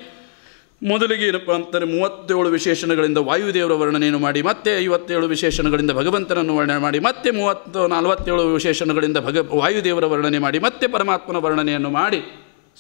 ಮೊದಲಿಗೆ ಏನಪ್ಪ ಅಂತಾರೆ ಮೂವತ್ತೇಳು ವಿಶೇಷಣಗಳಿಂದ ವಾಯುದೇವರ ವರ್ಣನೆಯನ್ನು ಮಾಡಿ, ಮತ್ತೆ ಐವತ್ತೇಳು ವಿಶೇಷಣಗಳಿಂದ ಭಗವಂತನನ್ನು ವರ್ಣನೆ ಮಾಡಿ, ಮತ್ತೆ ಮೂವತ್ತು, ನಲವತ್ತೇಳು ವಿಶೇಷಣಗಳಿಂದ ಭಗ, ವಾಯುದೇವರ ವರ್ಣನೆ ಮಾಡಿ, ಮತ್ತೆ ಪರಮಾತ್ಮನ ವರ್ಣನೆಯನ್ನು ಮಾಡಿ,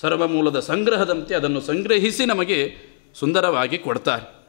ಸರ್ವಮೂಲದ ಸಂಗ್ರಹದಂತೆ ಅದನ್ನು ಸಂಗ್ರಹಿಸಿ ನಮಗೆ ಸುಂದರವಾಗಿ ಕೊಡ್ತಾರೆ.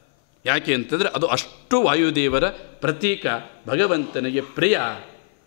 ಯಾಕೆ ಅಂತಂದರೆ ಅದು ಅಷ್ಟು ವಾಯುದೇವರ ಪ್ರತೀಕ ಭಗವಂತನಿಗೆ ಪ್ರಿಯ.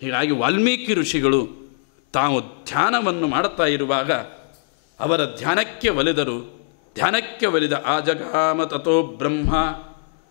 ಹೀಗಾಗಿ ವಾಲ್ಮೀಕಿ ಋಷಿಗಳು ತಾವು ಧ್ಯಾನವನ್ನು ಮಾಡುತ್ತಾ ಇರುವಾಗ ಅವರ ಧ್ಯಾನಕ್ಕೆ ಒಲಿದರು ಧ್ಯಾನಕ್ಕೆ ಒಲಿದ ಆ ಜಗಾಮ ತಥೋ ಬ್ರಹ್ಮ,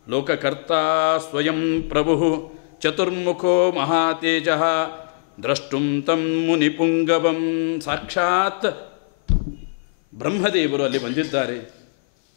ಲೋಕಕರ್ತ ಸ್ವಯಂ ಪ್ರಭು ಚತುರ್ಮುಖೋ ಮಹಾತೇಜ, ದ್ರಷ್ಟುಂ ತಂ ಮುನಿಪುಂಗವಂ. ಸಾಕ್ಷಾತ್ ಬ್ರಹ್ಮದೇವರು ಅಲ್ಲಿ ಬಂದಿದ್ದಾರೆ.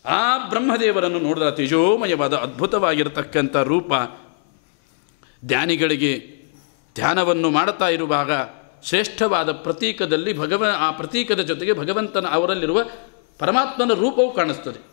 ಆ ಬ್ರಹ್ಮದೇವರನ್ನು ನೋಡಿದ ತೇಜೋಮಯವಾದ, ಅದ್ಭುತವಾಗಿರತಕ್ಕಂಥ ರೂಪ. ಧ್ಯಾನಿಗಳಿಗೆ ಧ್ಯಾನವನ್ನು ಮಾಡುತ್ತಾ ಇರುವಾಗ ಶ್ರೇಷ್ಠವಾದ ಪ್ರತೀಕದಲ್ಲಿ ಭಗವ, ಆ ಪ್ರತೀಕದ ಜೊತೆಗೆ ಭಗವಂತನ ಅವರಲ್ಲಿರುವ ಪರಮಾತ್ಮನ ರೂಪವು ಕಾಣಿಸ್ತದೆ.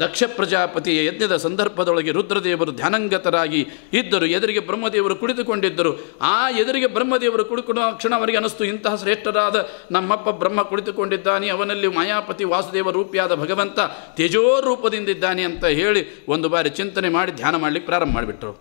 ದಕ್ಷ ಪ್ರಜಾಪತಿಯ ಯಜ್ಞದ ಸಂದರ್ಭದೊಳಗೆ ರುದ್ರದೇವರು ಧ್ಯಾನಂಗತರಾಗಿ ಇದ್ದರು, ಎದುರಿಗೆ ಬ್ರಹ್ಮದೇವರು ಕುಳಿತುಕೊಂಡಿದ್ದರು. ಆ ಎದುರಿಗೆ ಬ್ರಹ್ಮದೇವರು ಕುಳಿತುಕೊಂಡ ಕ್ಷಣ ಅವರಿಗೆ ಅನಿಸ್ತು ಇಂತಹ ಶ್ರೇಷ್ಠರಾದ ನಮ್ಮಪ್ಪ ಬ್ರಹ್ಮ ಕುಳಿತುಕೊಂಡಿದ್ದಾನೆ, ಅವನಲ್ಲಿ ಮಾಯಾಪತಿ ವಾಸುದೇವ ರೂಪಿಯಾದ ಭಗವಂತ ತೇಜೋ ರೂಪದಿಂದಿದ್ದಾನೆ ಅಂತ ಹೇಳಿ ಒಂದು ಬಾರಿ ಚಿಂತನೆ ಮಾಡಿ ಧ್ಯಾನ ಮಾಡಲಿಕ್ಕೆ ಪ್ರಾರಂಭ ಮಾಡಿಬಿಟ್ರು.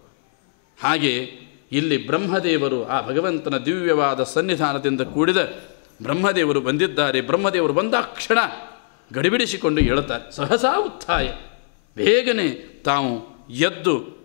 ಹಾಗೆ ಇಲ್ಲಿ ಬ್ರಹ್ಮದೇವರು ಆ ಭಗವಂತನ ದಿವ್ಯವಾದ ಸನ್ನಿಧಾನದಿಂದ ಕೂಡಿದ ಬ್ರಹ್ಮದೇವರು ಬಂದಿದ್ದಾರೆ. ಬ್ರಹ್ಮದೇವರು ಬಂದಾಕ್ಷಣ ಗಡಿಬಿಡಿಸಿಕೊಂಡು ಹೇಳುತ್ತಾರೆ. ಸಹಸಾ ಉತ್ಥಾಯ. ಬೇಗನೆ ತಾವು ಎದ್ದು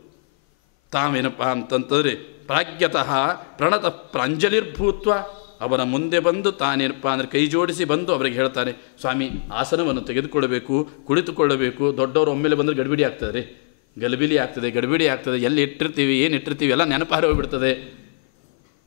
ತಾವೇನಪ್ಪ ಅಂತಂತಂದರೆ ಪ್ರಾಜ್ಞತಃ ಪ್ರಣತ ಪ್ರಾಂಜಲಿರ್ಭೂತ್ವ ಅವರ ಮುಂದೆ ಬಂದು ತಾನೇನಪ್ಪ ಅಂದರೆ ಕೈ ಜೋಡಿಸಿ ಬಂದು ಅವರಿಗೆ ಹೇಳ್ತಾರೆ, ಸ್ವಾಮಿ, ಆಸನವನ್ನು ತೆಗೆದುಕೊಳ್ಳಬೇಕು, ಕುಳಿತುಕೊಳ್ಳಬೇಕು, ದೊಡ್ಡವರು ಒಮ್ಮೆಲೆ ಬಂದರೆ ಗಡಿಬಿಡಿ ಆಗ್ತದೆ ರೀ. ಗಲಬಿಲಿ ಆಗ್ತದೆ, ಗಡಿಬಿಡಿ ಆಗ್ತದೆ, ಎಲ್ಲಿ ಇಟ್ಟಿರ್ತೀವಿ, ಏನು ಇಟ್ಟಿರ್ತೀವಿ, ಎಲ್ಲ ನೆನಪು ಹೋಗ್ಬಿಡ್ತದೆ.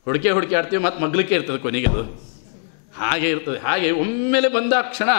ಹುಡುಕೆ ಹುಡುಕೆ ಆಡ್ತೀವಿ ಮತ್ತು ಮಗ್ಲಿಕ್ಕೆ ಇರ್ತದೆ ಕೊನೆಗೆ ಅದು ಹಾಗೆ ಇರ್ತದೆ. ಹಾಗೆ ಒಮ್ಮೆಲೆ ಬಂದಾಕ್ಷಣ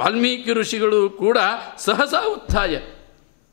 ವಾಲ್ಮೀಕಿ ಋಷಿಗಳು ಕೂಡ ಸಹಸಾ ಉತ್ಥಾಯ.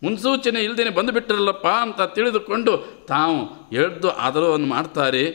ಮುನ್ಸೂಚನೆ ಇಲ್ಲದೇ ಬಂದುಬಿಟ್ಟಿರಲ್ಲಪ್ಪ ಅಂತ ತಿಳಿದುಕೊಂಡು ತಾವು ಎದ್ದು ಆದರವನ್ನು ಮಾಡ್ತಾರೆ.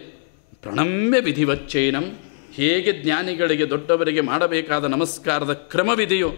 ಪ್ರಣಮ್ಯ ವಿಧಿವಚ್ಚೈನಂ. ಹೇಗೆ ಜ್ಞಾನಿಗಳಿಗೆ ದೊಡ್ಡವರಿಗೆ ಮಾಡಬೇಕಾದ ನಮಸ್ಕಾರದ ಕ್ರಮವಿದೆಯೋ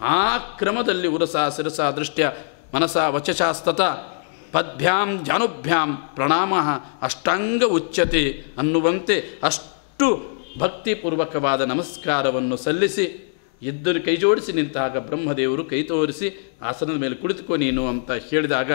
ಆ ಕ್ರಮದಲ್ಲಿ ಉರಸ ಶಿರಸ ದೃಷ್ಟ್ಯ ಮನಸ ವಚಶಾಸ್ತತ ಪದ್ಭ್ಯಾಂ ಜಾನುಭ್ಯಾಂ ಪ್ರಣಾಮ ಅಷ್ಟಾಂಗ ಉಚ್ಯತೆ ಅನ್ನುವಂತೆ ಅಷ್ಟು ಭಕ್ತಿಪೂರ್ವಕವಾದ ನಮಸ್ಕಾರವನ್ನು ಸಲ್ಲಿಸಿ, ಎದ್ದರು ಕೈ ಜೋಡಿಸಿ ನಿಂತಾಗ ಬ್ರಹ್ಮದೇವರು ಕೈ ತೋರಿಸಿ ಆಸನದ ಮೇಲೆ ಕುಳಿತುಕೋ ನೀನು ಅಂತ ಹೇಳಿದಾಗ,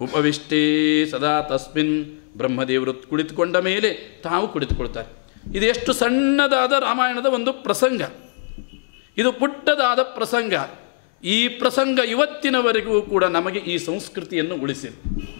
ಉಪವಿಷ್ಟೇ ಸದಾ ತಸ್ಮಿನ್ ಬ್ರಹ್ಮದೇವರು ಕುಳಿತುಕೊಂಡ ಮೇಲೆ ತಾವು ಕುಳಿತುಕೊಳ್ತಾರೆ. ಇದು ಎಷ್ಟು ಸಣ್ಣದಾದ ರಾಮಾಯಣದ ಒಂದು ಪ್ರಸಂಗ. ಇದು ಪುಟ್ಟದಾದ ಪ್ರಸಂಗ. ಈ ಪ್ರಸಂಗ ಇವತ್ತಿನವರೆಗೂ ಕೂಡ ನಮಗೆ ಈ ಸಂಸ್ಕೃತಿಯನ್ನು ಉಳಿಸಿದೆ.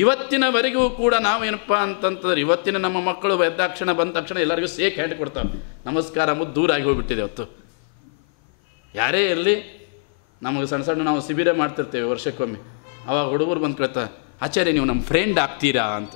ಇವತ್ತಿನವರೆಗೂ ಕೂಡ ನಾವೇನಪ್ಪ ಅಂತಂತಂದ್ರೆ ಇವತ್ತಿನ ನಮ್ಮ ಮಕ್ಕಳು ಎದ್ದಾಕ್ಷಣ ಬಂದ ತಕ್ಷಣ ಎಲ್ಲರಿಗೂ ಸೇಕ್ ಹ್ಯಾಂಡ್ ಕೊಡ್ತಾರೆ ನಮಸ್ಕಾರ ಮುದ್ದು ದೂರ ಆಗಿ ಹೋಗಿಬಿಟ್ಟಿದೆ ಅವತ್ತು. ಯಾರೇ ಇರಲಿ, ನಮಗೆ ಸಣ್ಣ ಸಣ್ಣ ನಾವು ಶಿಬಿರ ಮಾಡ್ತಿರ್ತೇವೆ ವರ್ಷಕ್ಕೊಮ್ಮೆ. ಅವಾಗ ಹುಡುಗರು ಬಂದು ಕೇಳ್ತಾರೆ ಆಚಾರ್ಯ, ನೀವು ನಮ್ಮ ಫ್ರೆಂಡ್ ಆಗ್ತೀರಾ? ಅಂತ.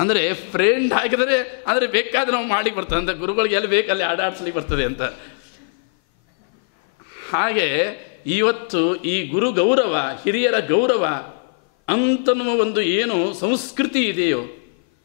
ಅಂದರೆ ಫ್ರೆಂಡ್ ಹಾಕಿದರೆ ಅಂದರೆ ಬೇಕಾದ್ರೆ ನಾವು ಮಾಡಿ ಬರ್ತದೆ ಅಂತ ಗುರುಗಳಿಗೆ ಎಲ್ಲಿ ಬೇಕಲ್ಲಿ ಆಡಾಡ್ಸ್ಲಿಕ್ಕೆ ಬರ್ತದೆ ಅಂತ. ಹಾಗೆ ಇವತ್ತು ಈ ಗುರು ಗೌರವ, ಹಿರಿಯರ ಗೌರವ ಅಂತನ್ನುವ ಒಂದು ಏನು ಸಂಸ್ಕೃತಿ ಇದೆಯೋ,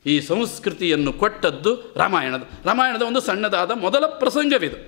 ಈ ಸಂಸ್ಕೃತಿಯನ್ನು ಕೊಟ್ಟದ್ದು ರಾಮಾಯಣದ. ರಾಮಾಯಣದ ಒಂದು ಸಣ್ಣದಾದ ಮೊದಲ ಪ್ರಸಂಗವಿದು.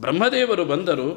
ಬ್ರಹ್ಮದೇವರು ಬಂದರು.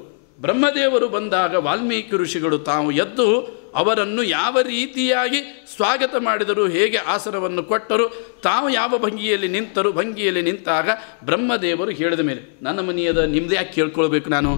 ಬ್ರಹ್ಮದೇವರು ಬಂದಾಗ ವಾಲ್ಮೀಕಿ ಋಷಿಗಳು ತಾವು ಎದ್ದು ಅವರನ್ನು ಯಾವ ರೀತಿಯಾಗಿ ಸ್ವಾಗತ ಮಾಡಿದರು, ಹೇಗೆ ಆಸನವನ್ನು ಕೊಟ್ಟರು, ತಾವು ಯಾವ ಭಂಗಿಯಲ್ಲಿ ನಿಂತರು, ಭಂಗಿಯಲ್ಲಿ ನಿಂತಾಗ ಬ್ರಹ್ಮದೇವರು ಹೇಳಿದ ಮೇಲೆ, ನನ್ನ ಮನೆಯದ ನಿಮ್ಮದೇ ಯಾಕೆ ಕೇಳ್ಕೊಳ್ಬೇಕು ನಾನು?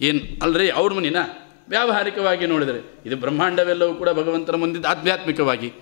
ಏನು, ಅಲ್ರಿ ಅವ್ರ ಮನಿನ? ವ್ಯಾವಹಾರಿಕವಾಗಿ ನೋಡಿದರೆ, ಇದು ಬ್ರಹ್ಮಾಂಡವೆಲ್ಲವೂ ಕೂಡ ಭಗವಂತನ ಮುಂದಿದ್ದ ಆಧ್ಯಾತ್ಮಿಕವಾಗಿ.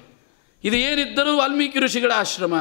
ಇದು ಏನಿದ್ದರೂ ವಾಲ್ಮೀಕಿ ಋಷಿಗಳ ಆಶ್ರಮ.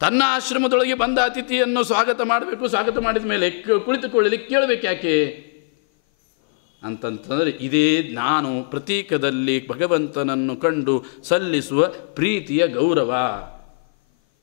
ತನ್ನ ಆಶ್ರಮದೊಳಗೆ ಬಂದ ಅತಿಥಿಯನ್ನು ಸ್ವಾಗತ ಮಾಡಬೇಕು, ಸ್ವಾಗತ ಮಾಡಿದ ಮೇಲೆ ಕುಳಿತುಕೊಳ್ಳಲಿ ಕುಳಿತುಕೊಳ್ಳಲಿಕ್ಕೆ ಕೇಳಬೇಕು ಯಾಕೆ? ಅಂತಂತಂದರೆ, ಇದೇ ನಾನು ಪ್ರತೀಕದಲ್ಲಿ ಭಗವಂತನನ್ನು ಕಂಡು ಸಲ್ಲಿಸುವ ಪ್ರೀತಿಯ ಗೌರವ.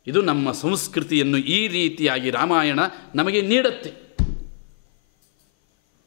ಇದು ನಮ್ಮ ಸಂಸ್ಕೃತಿಯನ್ನು ಈ ರೀತಿಯಾಗಿ ರಾಮಾಯಣ ನಮಗೆ ನೀಡುತ್ತೆ.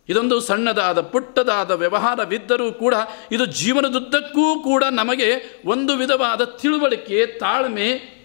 ಇದೊಂದು ಸಣ್ಣದಾದ, ಪುಟ್ಟದಾದ ವ್ಯವಹಾರವಿದ್ದರೂ ಕೂಡ ಇದು ಜೀವನದುದ್ದಕ್ಕೂ ಕೂಡ ನಮಗೆ ಒಂದು ವಿಧವಾದ ತಿಳುವಳಿಕೆ, ತಾಳ್ಮೆ,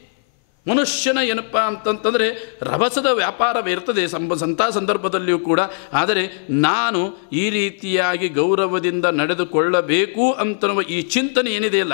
ಮನುಷ್ಯನ ಏನಪ್ಪ ಅಂತಂತಂದರೆ ರಭಸದ ವ್ಯಾಪಾರವಿರ್ತದೆ ಸಂಬ, ಸಂತಾ ಸಂದರ್ಭದಲ್ಲಿಯೂ ಕೂಡ. ಆದರೆ ನಾನು ಈ ರೀತಿಯಾಗಿ ಗೌರವದಿಂದ ನಡೆದುಕೊಳ್ಳಬೇಕು ಅಂತನ್ನುವ ಈ ಚಿಂತನೆ ಏನಿದೆಯಲ್ಲ,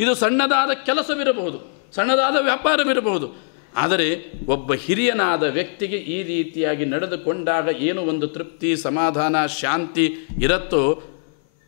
ಇದು ಸಣ್ಣದಾದ ಕೆಲಸವಿರಬಹುದು, ಸಣ್ಣದಾದ ವ್ಯಾಪಾರವಿರಬಹುದು. ಆದರೆ ಒಬ್ಬ ಹಿರಿಯನಾದ ವ್ಯಕ್ತಿಗೆ ಈ ರೀತಿಯಾಗಿ ನಡೆದುಕೊಂಡಾಗ ಏನು ಒಂದು ತೃಪ್ತಿ, ಸಮಾಧಾನ, ಶಾಂತಿ ಇರುತ್ತೋ,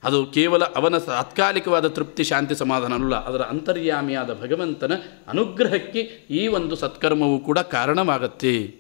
ಅದು ಕೇವಲ ಅವನ ತಾತ್ಕಾಲಿಕವಾದ ತೃಪ್ತಿ, ಶಾಂತಿ, ಸಮಾಧಾನ ಅಲ್ಲ. ಅದರ ಅಂತರ್ಯಾಮಿಯಾದ ಭಗವಂತನ ಅನುಗ್ರಹಕ್ಕೆ ಈ ಒಂದು ಸತ್ಕರ್ಮವು ಕೂಡ ಕಾರಣವಾಗತ್ತೆ.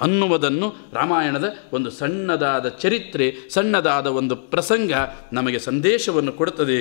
ಅನ್ನುವುದನ್ನು ರಾಮಾಯಣದ ಒಂದು ಸಣ್ಣದಾದ ಚರಿತ್ರೆ, ಸಣ್ಣದಾದ ಒಂದು ಪ್ರಸಂಗ ನಮಗೆ ಸಂದೇಶವನ್ನು ಕೊಡುತ್ತದೆ.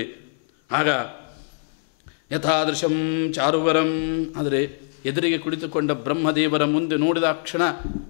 ಆಗ ಯಥಾದೃಶಂ ಚಾರುವರಂ, ಆದರೆ ಎದುರಿಗೆ ಕುಳಿತುಕೊಂಡ ಬ್ರಹ್ಮದೇವರ ಮುಂದೆ ನೋಡಿದ ಕ್ಷಣ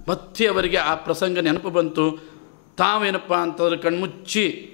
ಮತ್ತೆ ಅವರಿಗೆ ಆ ಪ್ರಸಂಗ ನೆನಪು ಬಂತು. ತಾವೇನಪ್ಪ ಅಂತಂದ್ರೆ ಕಣ್ಮುಚ್ಚಿ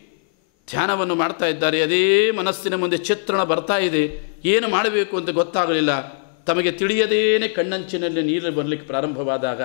ಧ್ಯಾನವನ್ನು ಮಾಡ್ತಾ ಇದ್ದಾರೆ. ಅದೇ ಮನಸ್ಸಿನ ಮುಂದೆ ಚಿತ್ರಣ ಬರ್ತಾ ಇದೆ. ಏನು ಮಾಡಬೇಕು ಅಂತ ಗೊತ್ತಾಗಲಿಲ್ಲ. ತಮಗೆ ತಿಳಿಯದೇನೆ ಕಣ್ಣಂಚಿನಲ್ಲಿ ನೀರು ಬರಲಿಕ್ಕೆ ಪ್ರಾರಂಭವಾದಾಗ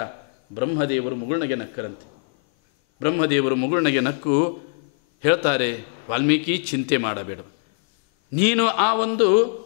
ಬ್ರಹ್ಮದೇವರು ಮುಗುಳ್ನಗೆ ನಕ್ಕರಂತೆ. ಬ್ರಹ್ಮದೇವರು ಮುಗುಳ್ನಗೆ ನಕ್ಕು ಹೇಳ್ತಾರೆ, ವಾಲ್ಮೀಕಿ ಚಿಂತೆ ಮಾಡಬೇಡ. ನೀನು ಆ ಒಂದು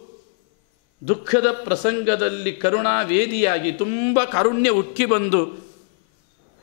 ದುಃಖದ ಪ್ರಸಂಗದಲ್ಲಿ ಕರುಣಾವೇದಿಯಾಗಿ ತುಂಬ ಕಾರುಣ್ಯ ಉಕ್ಕಿ ಬಂದು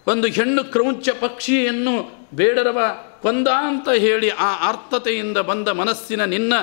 ಒಂದು ಹೆಣ್ಣು ಕ್ರೌಂಚ ಪಕ್ಷಿಯನ್ನು ಬೇಡರವ ಕೊಂದ ಅಂತ ಹೇಳಿ ಆ ಆರ್ತತೆಯಿಂದ ಬಂದ ಮನಸ್ಸಿನ ನಿನ್ನ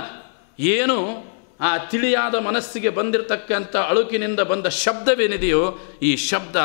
ಏನು ಆ ತಿಳಿಯಾದ ಮನಸ್ಸಿಗೆ ಬಂದಿರತಕ್ಕಂಥ ಅಳುಕಿನಿಂದ ಬಂದ ಶಬ್ದವೇನಿದೆಯೋ ಈ ಶಬ್ದ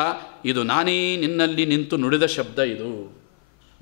ಇದು ನಾನೇ ನಿನ್ನಲ್ಲಿ ನಿಂತು ನುಡಿದ ಶಬ್ದ ಇದು.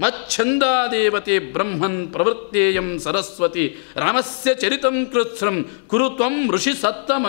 ಮಚ್ಛಂದಾದೇವತೆ ಬ್ರಹ್ಮನ್ ಪ್ರವೃತ್ತೇಯಂ ಸರಸ್ವತಿ ರಾಮಸ್ಯ ಚರಿತಂ ಕೃತ್ಸ್ರಂ ಕುರುತ್ವಂ ಋಷಿ ಸತ್ತಮ.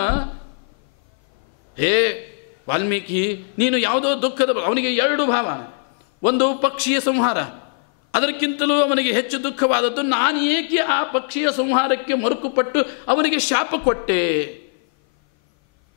ಹೇ ವಾಲ್ಮೀಕಿ, ನೀನು ಯಾವುದೋ ದುಃಖದ ಅವನಿಗೆ ಎರಡು ಭಾವ. ಒಂದು ಪಕ್ಷಿಯ ಸಂಹಾರ. ಅದಕ್ಕಿಂತಲೂ ಅವನಿಗೆ ಹೆಚ್ಚು ದುಃಖವಾದದ್ದು ನಾನು ಏಕೆ ಆ ಪಕ್ಷಿಯ ಸಂಹಾರಕ್ಕೆ ಮರುಕುಪಟ್ಟು ಅವನಿಗೆ ಶಾಪ ಕೊಟ್ಟೆ?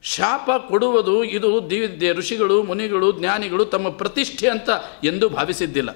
ಶಾಪ ಕೊಡುವುದು ಇದು ದಿವ್ಯ ಋಷಿಗಳು, ಮುನಿಗಳು, ಜ್ಞಾನಿಗಳು ತಮ್ಮ ಪ್ರತಿಷ್ಠೆ ಅಂತ ಎಂದು ಭಾವಿಸಿದ್ದಿಲ್ಲ.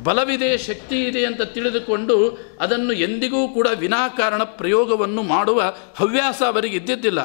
ಬಲವಿದೆ, ಶಕ್ತಿ ಇದೆ ಅಂತ ತಿಳಿದುಕೊಂಡು ಅದನ್ನು ಎಂದಿಗೂ ಕೂಡ ವಿನಾಕಾರಣ ಪ್ರಯೋಗವನ್ನು ಮಾಡುವ ಹವ್ಯಾಸ ಅವರಿಗೆ ಇದ್ದಿದ್ದಿಲ್ಲ.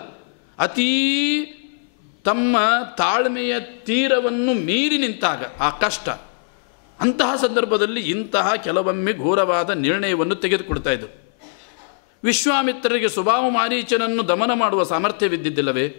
ಅತೀ ತಮ್ಮ ತಾಳ್ಮೆಯ ತೀರವನ್ನು ಮೀರಿ ನಿಂತಾಗ ಆ ಕಷ್ಟ. ಅಂತಹ ಸಂದರ್ಭದಲ್ಲಿ ಇಂತಹ ಕೆಲವೊಮ್ಮೆ ಘೋರವಾದ ನಿರ್ಣಯವನ್ನು ತೆಗೆದುಕೊಡ್ತಾ ಇದ್ದರು. ವಿಶ್ವಾಮಿತ್ರರಿಗೆ ಸುಭಾವ ಮಾರೀಚನನ್ನು ದಮನ ಮಾಡುವ ಸಾಮರ್ಥ್ಯವಿದ್ದಿದ್ದಿಲ್ಲವೇ?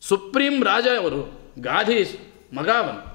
ಸುಪ್ರೀಂ ರಾಜ ಅವರು ಗಾಧೀಶ್ ಮಗ ಅವನು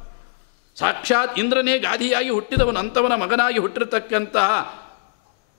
ಸಾಕ್ಷಾತ್ ಇಂದ್ರನೇ ಗಾಧಿಯಾಗಿ ಹುಟ್ಟಿದವನು ಅಂಥವನ ಮಗನಾಗಿ ಹುಟ್ಟಿರತಕ್ಕಂತಹ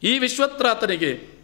ಈ ವಿಶ್ವತ್ರಾತನಿಗೆ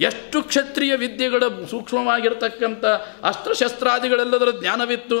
ಎಷ್ಟು ಕ್ಷತ್ರಿಯ ವಿದ್ಯೆಗಳ ಸೂಕ್ಷ್ಮವಾಗಿರತಕ್ಕಂಥ ಅಸ್ತ್ರಶಸ್ತ್ರಾದಿಗಳೆಲ್ಲದರ ಜ್ಞಾನವಿತ್ತು.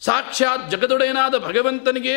ಸಾಕ್ಷಾತ್ ಜಗದೊಡೆಯನಾದ ಭಗವಂತನಿಗೆ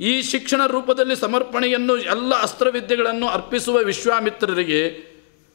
ಈ ಶಿಕ್ಷಣ ರೂಪದಲ್ಲಿ ಸಮರ್ಪಣೆಯನ್ನು, ಎಲ್ಲ ಅಸ್ತ್ರವಿದ್ಯೆಗಳನ್ನು ಅರ್ಪಿಸುವ ವಿಶ್ವಾಮಿತ್ರರಿಗೆ,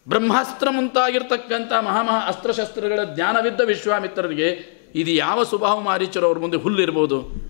ಬ್ರಹ್ಮಾಸ್ತ್ರ ಮುಂತಾಗಿರ್ತಕ್ಕಂಥ ಮಹಾಮಹಾ ಅಸ್ತ್ರಶಸ್ತ್ರಗಳ ಜ್ಞಾನವಿದ್ದ ವಿಶ್ವಾಮಿತ್ರರಿಗೆ, ಇದು ಯಾವ ಸುಭಾವ ಮಾರೀಚರು ಅವ್ರ ಮುಂದೆ ಹುಲ್ಲಿರ್ಬೋದು?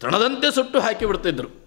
ತಣದಂತೆ ಸುಟ್ಟು ಹಾಕಿಬಿಡ್ತಿದ್ರು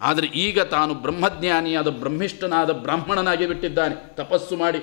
ಆದರೆ ಈಗ ತಾನು ಬ್ರಹ್ಮಜ್ಞಾನಿಯಾದ ಬ್ರಹ್ಮಿಷ್ಠನಾದ ಬ್ರಾಹ್ಮಣನಾಗಿ ಬಿಟ್ಟಿದ್ದಾನೆ. ತಪಸ್ಸು ಮಾಡಿ.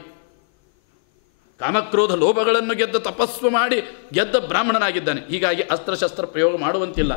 ಕಾಮಕ್ರೋಧ ಲೋಭಗಳನ್ನು ಗೆದ್ದ ತಪಸ್ಸು ಮಾಡಿ ಗೆದ್ದ ಬ್ರಾಹ್ಮಣನಾಗಿದ್ದಾನೆ. ಹೀಗಾಗಿ ಅಸ್ತ್ರಶಸ್ತ್ರ ಪ್ರಯೋಗ ಮಾಡುವಂತಿಲ್ಲ.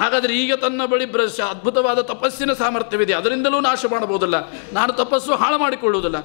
ಹಾಗಾದರೆ ಈಗ ತನ್ನ ಬಳಿ ಅದ್ಭುತವಾದ ತಪಸ್ಸಿನ ಸಾಮರ್ಥ್ಯವಿದೆ. ಅದರಿಂದಲೂ ನಾಶ ಮಾಡಬಹುದಲ್ಲ. ನಾನು ತಪಸ್ಸು ಹಾಳು ಮಾಡಿಕೊಳ್ಳುವುದಿಲ್ಲ.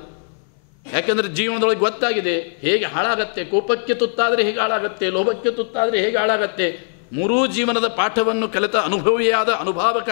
ಯಾಕೆಂದರೆ ಜೀವನದೊಳಗೆ ಗೊತ್ತಾಗಿದೆ ಹೇಗೆ ಹಾಳಾಗತ್ತೆ, ಕೋಪಕ್ಕೆ ತುತ್ತಾದರೆ ಹೇಗೆ ಹಾಳಾಗತ್ತೆ, ಲೋಭಕ್ಕೆ ತುತ್ತಾದರೆ ಹೇಗೆ ಹಾಳಾಗತ್ತೆ ಮೂರೂ ಜೀವನದ ಪಾಠವನ್ನು ಕಲಿತ ಅನುಭವಿಯಾದ ಅನುಭಾವಕ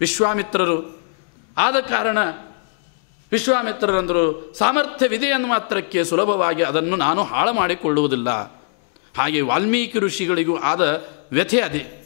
ವಿಶ್ವಾಮಿತ್ರರು. ಆದ ಕಾರಣ ವಿಶ್ವಾಮಿತ್ರರಂದರು ಸಾಮರ್ಥ್ಯವಿದೆ ಅನ್ನೋ ಮಾತ್ರಕ್ಕೆ ಸುಲಭವಾಗಿ ಅದನ್ನು ನಾನು ಹಾಳು ಮಾಡಿಕೊಳ್ಳುವುದಿಲ್ಲ. ಹಾಗೆ ವಾಲ್ಮೀಕಿ ಋಷಿಗಳಿಗೂ ಆದ ವ್ಯಥೆ ಅದೇ.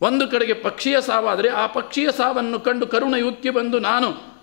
ಒಂದು ಕಡೆಗೆ ಪಕ್ಷಿಯ ಸಾವಾದರೆ ಆ ಪಕ್ಷಿಯ ಸಾವನ್ನು ಕಂಡು ಕರುಣಯುಕ್ತಿ ಬಂದು ನಾನು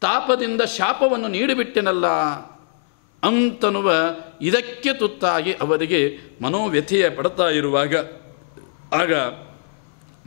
ತಾಪದಿಂದ ಶಾಪವನ್ನು ನೀಡಿಬಿಟ್ಟೆನಲ್ಲ. ಅಂತನ್ನುವ ಇದಕ್ಕೆ ತುತ್ತಾಗಿ ಅವರಿಗೆ ಮನೋವ್ಯಥೆಯ ಪಡ್ತಾ ಇರುವಾಗ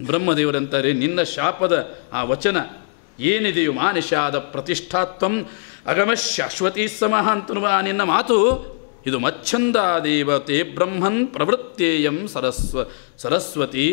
ಬ್ರಹ್ಮದೇವರಂತಾರೆ, ನಿನ್ನ ಶಾಪದ ಆ ವಚನ ಏನಿದೆಯೋ ಮಾನಿಷಾದ ಪ್ರತಿಷ್ಠಾತ್ವಂ ಅಗಮ ಶಾಶ್ವತಿ ಸಮಹ ಅಂತನ್ನುವ ನಿನ್ನ ಮಾತು, ಇದು ಮಚ್ಛಂದ ದೇವತೆ ಬ್ರಹ್ಮನ್ ಪ್ರವೃತ್ತೇಯಂ ಸರಸ್ವ, ಸರಸ್ವತಿ,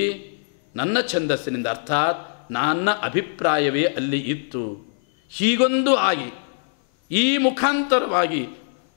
ನನ್ನ ಛಂದಸ್ಸಿನಿಂದ ಅರ್ಥಾತ್ ನನ್ನ ಅಭಿಪ್ರಾಯವೇ ಅಲ್ಲಿ ಇತ್ತು. ಹೀಗೊಂದು ಆಗಿ, ಈ ಮುಖಾಂತರವಾಗಿ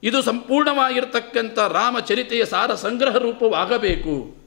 ಇದು ಸಂಪೂರ್ಣವಾಗಿರ್ತಕ್ಕಂಥ ರಾಮಚರಿತೆಯ ಸಾರ ಸಂಗ್ರಹ ರೂಪವಾಗಬೇಕು.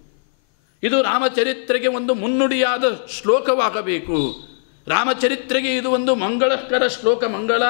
ಇದು ರಾಮಚರಿತ್ರೆಗೆ ಒಂದು ಮುನ್ನುಡಿಯಾದ ಶ್ಲೋಕವಾಗಬೇಕು. ರಾಮಚರಿತ್ರೆಗೆ ಇದು ಒಂದು ಮಂಗಳಕರ ಶ್ಲೋಕ, ಮಂಗಳ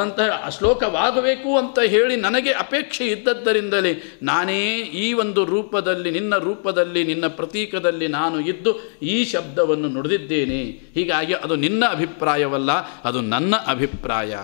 ಅಂತ ಶ್ಲೋಕವಾಗಬೇಕು ಅಂತ ಹೇಳಿ ನನಗೆ ಅಪೇಕ್ಷೆ ಇದ್ದದ್ದರಿಂದಲೇ ನಾನೇ ಈ ಒಂದು ರೂಪದಲ್ಲಿ, ನಿನ್ನ ರೂಪದಲ್ಲಿ, ನಿನ್ನ ಪ್ರತೀಕದಲ್ಲಿ ನಾನು ಇದ್ದು ಈ ಶಬ್ದವನ್ನು ನುಡಿದಿದ್ದೇನೆ. ಹೀಗಾಗಿ ಅದು ನಿನ್ನ ಅಭಿಪ್ರಾಯವಲ್ಲ, ಅದು ನನ್ನ ಅಭಿಪ್ರಾಯ.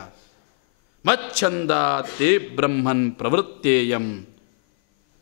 ಮಚ್ಛಂದ ತೇ ಬ್ರಹ್ಮನ್ ಪ್ರವೃತ್ತೇಯಂ.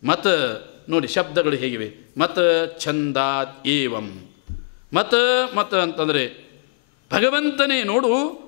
ಮತ ನೋಡಿ ಶಬ್ದಗಳು ಹೇಗಿವೆ? ಮತ ಛಂದಾತ್ ಏವಂ. ಮತ ಮತ ಅಂತಂದರೆ ಭಗವಂತನೇ ನೋಡು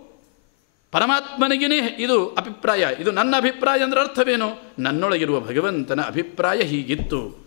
ಪರಮಾತ್ಮನಿಗೇ ಇದು ಅಭಿಪ್ರಾಯ. ಇದು ನನ್ನ ಅಭಿಪ್ರಾಯ ಅಂದರೆ ಅರ್ಥವೇನು? ನನ್ನೊಳಗಿರುವ ಭಗವಂತನ ಅಭಿಪ್ರಾಯ ಹೀಗಿತ್ತು.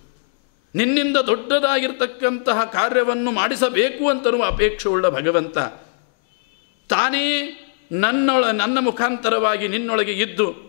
ನಿನ್ನಿಂದ ದೊಡ್ಡದಾಗಿರ್ತಕ್ಕಂತಹ ಕಾರ್ಯವನ್ನು ಮಾಡಿಸಬೇಕು ಅಂತರುವ ಅಪೇಕ್ಷೆ ಉಳ್ಳ ಭಗವಂತ. ತಾನೇ ನನ್ನೊಳ, ನನ್ನ ಮುಖಾಂತರವಾಗಿ ನಿನ್ನೊಳಗೆ ಇದ್ದು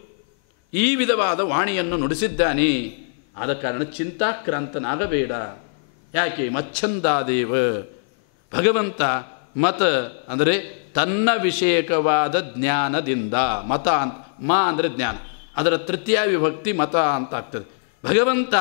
ಈ ವಿಧವಾದ ವಾಣಿಯನ್ನು ನುಡಿಸಿದ್ದಾನೆ. ಆದ ಕಾರಣ ಚಿಂತಾಕ್ರಾಂತನಾಗಬೇಡ. ಯಾಕೆ? ಮಚ್ಛಂದಾದೇವ ಭಗವಂತ ಮತ ಅಂದರೆ ತನ್ನ ವಿಷಯಕವಾದ ಜ್ಞಾನದಿಂದ, ಮತ ಅಂತ, ಮಾ ಅಂದರೆ ಜ್ಞಾನ. ಅದರ ತೃತೀಯ ವಿಭಕ್ತಿ ಮತ ಅಂತ ಆಗ್ತದೆ. ಭಗವಂತ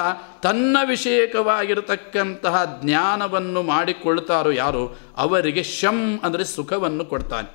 ತನ್ನ ವಿಷಯಕವಾಗಿರತಕ್ಕಂತಹ ಜ್ಞಾನವನ್ನು ಮಾಡಿಕೊಳ್ತಾರೋ ಯಾರು ಅವರಿಗೆ ಶಂ ಅಂದರೆ ಸುಖವನ್ನು ಕೊಡ್ತಾನೆ.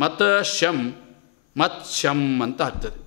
ಮತ ಶಂ ಮತ್ ಶಂ ಅಂತ ಆಗ್ತದೆ.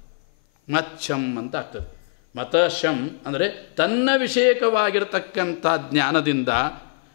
ಶಂ ಅಂತ ಆಗ್ತದೆ. ಮತ ಶಂ ಅಂದರೆ ತನ್ನ ವಿಷಯಕವಾಗಿರ್ತಕ್ಕಂಥ ಜ್ಞಾನದಿಂದ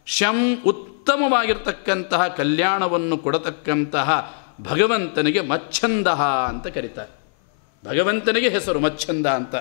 ಶಂ ಉತ್ತಮವಾಗಿರ್ತಕ್ಕಂತಹ ಕಲ್ಯಾಣವನ್ನು ಕೊಡತಕ್ಕಂತಹ ಭಗವಂತನಿಗೆ ಮಚ್ಛಂದ ಅಂತ ಕರೀತಾರೆ. ಭಗವಂತನಿಗೆ ಹೆಸರು ಮಚ್ಛಂದ ಅಂತ.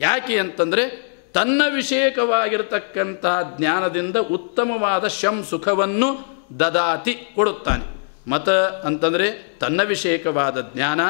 ಯಾಕೆ ಅಂತಂದರೆ ತನ್ನ ವಿಷಯಕವಾಗಿರತಕ್ಕಂತಹ ಜ್ಞಾನದಿಂದ ಉತ್ತಮವಾದ ಶಂ ಸುಖವನ್ನು ದದಾತಿ ಕೊಡುತ್ತಾನೆ. ಮತ ಅಂತಂದರೆ ತನ್ನ ವಿಷಯಕವಾದ ಜ್ಞಾನ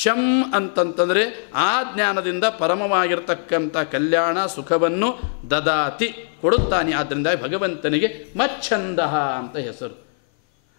ಶಂ ಅಂತಂತಂದರೆ ಆ ಜ್ಞಾನದಿಂದ ಪರಮವಾಗಿರ್ತಕ್ಕಂಥ ಕಲ್ಯಾಣ ಸುಖವನ್ನು ದದಾತಿ, ಕೊಡುತ್ತಾನೆ. ಆದ್ದರಿಂದ ಭಗವಂತನಿಗೆ ಮಚ್ಛಂದ ಅಂತ ಹೆಸರು.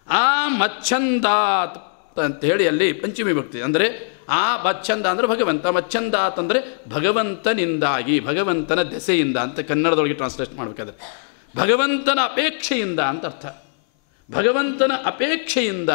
ಆ ಮಚ್ಛಂದಾತ್ ಅಂತ ಹೇಳಿ ಅಲ್ಲಿ ಪಂಚಮಿ ಭಕ್ತಿ, ಅಂದರೆ ಆ ಮಚ್ಛಂದ ಅಂದರೆ ಭಗವಂತ ಮಚ್ಛಂದಾತ್ ಅಂದರೆ ಭಗವಂತನಿಂದಾಗಿ, ಭಗವಂತನ ದೆಸೆಯಿಂದ ಅಂತ ಕನ್ನಡದೊಳಗೆ ಟ್ರಾನ್ಸ್ಲೇಟ್ ಮಾಡಬೇಕಾದ್ರೆ. ಭಗವಂತನ ಅಪೇಕ್ಷೆಯಿಂದ ಅಂತ ಅರ್ಥ. ಭಗವಂತನ ಅಪೇಕ್ಷೆಯಿಂದ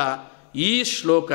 ಈ ಶ್ಲೋಕ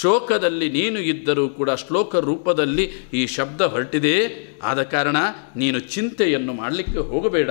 ಶ್ಲೋಕದಲ್ಲಿ ನೀನು ಇದ್ದರೂ ಕೂಡ ಶ್ಲೋಕ ರೂಪದಲ್ಲಿ ಈ ಶಬ್ದ ಹೊರಟಿದೆ. ಆದ ಕಾರಣ ನೀನು ಚಿಂತೆಯನ್ನು ಮಾಡಲಿಕ್ಕೆ ಹೋಗಬೇಡ.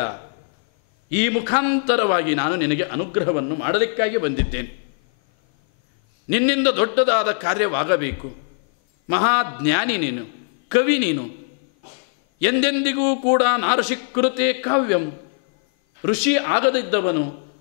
ಈ ಮುಖಾಂತರವಾಗಿ ನಾನು ನಿನಗೆ ಅನುಗ್ರಹವನ್ನು ಮಾಡಲಿಕ್ಕಾಗಿ ಬಂದಿದ್ದೇನೆ. ನಿನ್ನಿಂದ ದೊಡ್ಡದಾದ ಕಾರ್ಯವಾಗಬೇಕು. ಮಹಾಜ್ಞಾನಿ ನೀನು, ಕವಿ ನೀನು. ಎಂದೆಂದಿಗೂ ಕೂಡ ನಾರಸಿಕೃತೆ ಕಾವ್ಯಂ. ಋಷಿ ಆಗದಿದ್ದವನು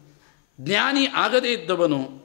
ಜ್ಞಾನಿ ಆಗದೇ ಇದ್ದವನು.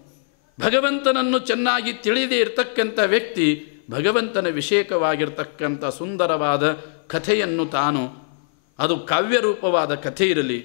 ಭಗವಂತನನ್ನು ಚೆನ್ನಾಗಿ ತಿಳಿದೇ ಇರತಕ್ಕಂಥ ವ್ಯಕ್ತಿ ಭಗವಂತನ ವಿಷಯಕವಾಗಿರ್ತಕ್ಕಂಥ ಸುಂದರವಾದ ಕಥೆಯನ್ನು ತಾನು, ಅದು ಕಾವ್ಯರೂಪವಾದ ಕಥೆ ಇರಲಿ,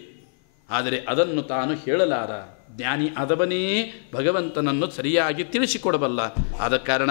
ಆದರೆ ಅದನ್ನು ತಾನು ಹೇಳಲಾರ. ಜ್ಞಾನಿ ಆದವನೇ ಭಗವಂತನನ್ನು ಸರಿಯಾಗಿ ತಿಳಿಸಿಕೊಡಬಲ್ಲ. ಆದ ಕಾರಣ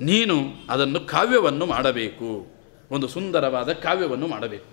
ನೀನು ಅದನ್ನು ಕಾವ್ಯವನ್ನು ಮಾಡಬೇಕು, ಒಂದು ಸುಂದರವಾದ ಕಾವ್ಯವನ್ನು ಮಾಡಬೇಕು.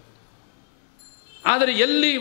ಆದರೆ ಎಲ್ಲಿ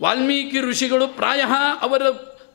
ವಾಲ್ಮೀಕಿ ಋಷಿಗಳು ಪ್ರಾಯ ಅವರ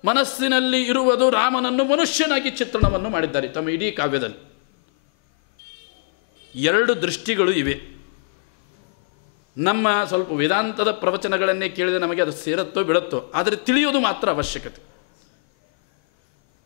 ಮನಸ್ಸಿನಲ್ಲಿ ಇರುವುದು ರಾಮನನ್ನು ಮನುಷ್ಯನಾಗಿ ಚಿತ್ರಣವನ್ನು ಮಾಡಿದ್ದಾರೆ. ತಮ್ಮ ಇಡೀ ಕಾವ್ಯದಲ್ಲಿ. ಎರಡು ದೃಷ್ಟಿಗಳು ಇವೆ. ನಮ್ಮ ಸ್ವಲ್ಪ ವೇದಾಂತದ ಪ್ರವಚನಗಳನ್ನೇ ಕೇಳಿದರೆ ನಮಗೆ ಅದು ಸೇರುತ್ತೋ ಬಿಡುತ್ತೋ ಆದರೆ ತಿಳಿಯೋದು ಮಾತ್ರ ಅವಶ್ಯಕತೆ.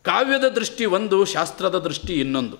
ಕಾವ್ಯದ ದೃಷ್ಟಿ ಒಂದು, ಶಾಸ್ತ್ರದ ದೃಷ್ಟಿ ಇನ್ನೊಂದು.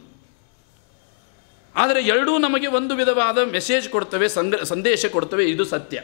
ಆದರೆ ಎರಡೂ ನಮಗೆ ಒಂದು ವಿಧವಾದ ಮೆಸೇಜ್ ಕೊಡ್ತವೆ ಸಂದೇಶ ಕೊಡ್ತವೆ, ಇದು ಸತ್ಯ.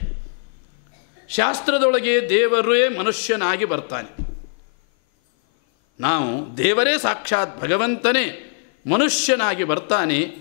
ಶಾಸ್ತ್ರದೊಳಗೆ ದೇವರೇ ಮನುಷ್ಯನಾಗಿ ಬರ್ತಾನೆ. ನಾವು ದೇವರೇ ಸಾಕ್ಷಾತ್ ಭಗವಂತನೇ, ಮನುಷ್ಯನಾಗಿ ಬರ್ತಾನೆ,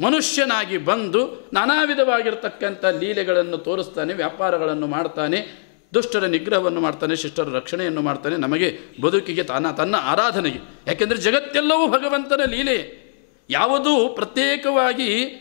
ಮನುಷ್ಯನಾಗಿ ಬಂದು ನಾನಾ ವಿಧವಾಗಿರ್ತಕ್ಕಂಥ ಲೀಲೆಗಳನ್ನು ತೋರಿಸ್ತಾನೆ, ವ್ಯಾಪಾರಗಳನ್ನು ಮಾಡ್ತಾನೆ, ದುಷ್ಟರ ನಿಗ್ರಹವನ್ನು ಮಾಡ್ತಾನೆ, ಶಿಷ್ಟರ ರಕ್ಷಣೆಯನ್ನು ಮಾಡ್ತಾನೆ, ನಮಗೆ ಬದುಕಿಗೆ ತಾನ ತನ್ನ ಆರಾಧನೆಗೆ. ಯಾಕೆಂದರೆ ಜಗತ್ತೆಲ್ಲವೂ ಭಗವಂತನ ಲೀಲೆ. ಯಾವುದೂ ಪ್ರತ್ಯೇಕವಾಗಿ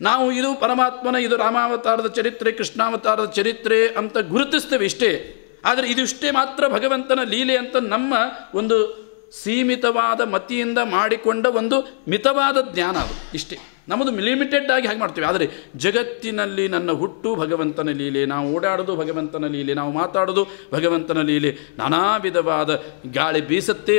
ನಾವು ಇದು ಪರಮಾತ್ಮನ, ಇದು ರಾಮಾವತಾರದ ಚರಿತ್ರೆ, ಕೃಷ್ಣಾವತಾರದ ಚರಿತ್ರೆ ಅಂತ ಗುರುತಿಸ್ತೇವೆ ಇಷ್ಟೇ. ಆದರೆ ಇದಿಷ್ಟೇ ಮಾತ್ರ ಭಗವಂತನ ಲೀಲೆ ಅಂತ ನಮ್ಮ ಒಂದು ಸೀಮಿತವಾದ ಮತಿಯಿಂದ ಮಾಡಿಕೊಂಡ ಒಂದು ಮಿತವಾದ ಜ್ಞಾನ ಅದು, ಇಷ್ಟೇ. ನಮ್ಮದು ಲಿಮಿಟೆಡ್ ಆಗಿ ಹಾಗೆ ಮಾಡ್ತೀವಿ. ಆದರೆ ಜಗತ್ತಿನಲ್ಲಿ ನನ್ನ ಹುಟ್ಟು ಭಗವಂತನ ಲೀಲೆ, ನಾವು ಓಡಾಡೋದು ಭಗವಂತನ ಲೀಲೆ, ನಾವು ಮಾತಾಡೋದು ಭಗವಂತನ ಲೀಲೆ, ನಾನಾ ವಿಧವಾದ ಗಾಳಿ ಬೀಸತ್ತೆ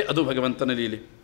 ಅದು ಭಗವಂತನ ಲೀಲೆ.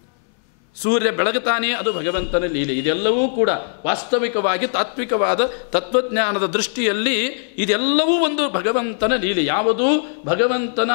ಸೂರ್ಯ ಬೆಳಗುತ್ತಾನೆ, ಅದು ಭಗವಂತನ ಲೀಲೆ. ಇದೆಲ್ಲವೂ ಕೂಡ ವಾಸ್ತವಿಕವಾಗಿ ತಾತ್ವಿಕವಾದ ತತ್ವಜ್ಞಾನದ ದೃಷ್ಟಿಯಲ್ಲಿ ಇದೆಲ್ಲವೂ ಒಂದು ಭಗವಂತನ ಲೀಲೆ. ಯಾವುದು? ಭಗವಂತನ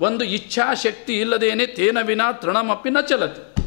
ಒಂದು ಇಚ್ಛಾಶಕ್ತಿ ಇಲ್ಲದೇನೆ ತೇನ ವಿನ ತೃಣಮಪ್ಪಿ ನ ಚಲತಿ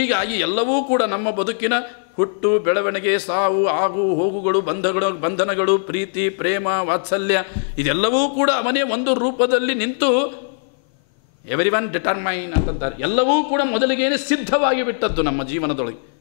ಹೀಗಾಗಿ ಎಲ್ಲವೂ ಕೂಡ ನಮ್ಮ ಬದುಕಿನ ಹುಟ್ಟು, ಬೆಳವಣಿಗೆ, ಸಾವು, ಆಗು, ಹೋಗುಗಳು, ಬಂಧಗಳು, ಬಂಧನಗಳು, ಪ್ರೀತಿ, ಪ್ರೇಮ, ವಾತ್ಸಲ್ಯ, ಇದೆಲ್ಲವೂ ಕೂಡ ಅವನೇ ಒಂದು ರೂಪದಲ್ಲಿ ನಿಂತು ಎವರಿ ಒನ್ ಡಿಟರ್ಮೈನ್ ಅಂತಂತಾರೆ. ಎಲ್ಲವೂ ಕೂಡ ಮೊದಲಿಗೇನೆ ಸಿದ್ಧವಾಗಿ ಬಿಟ್ಟದ್ದು ನಮ್ಮ ಜೀವನದೊಳಗೆ.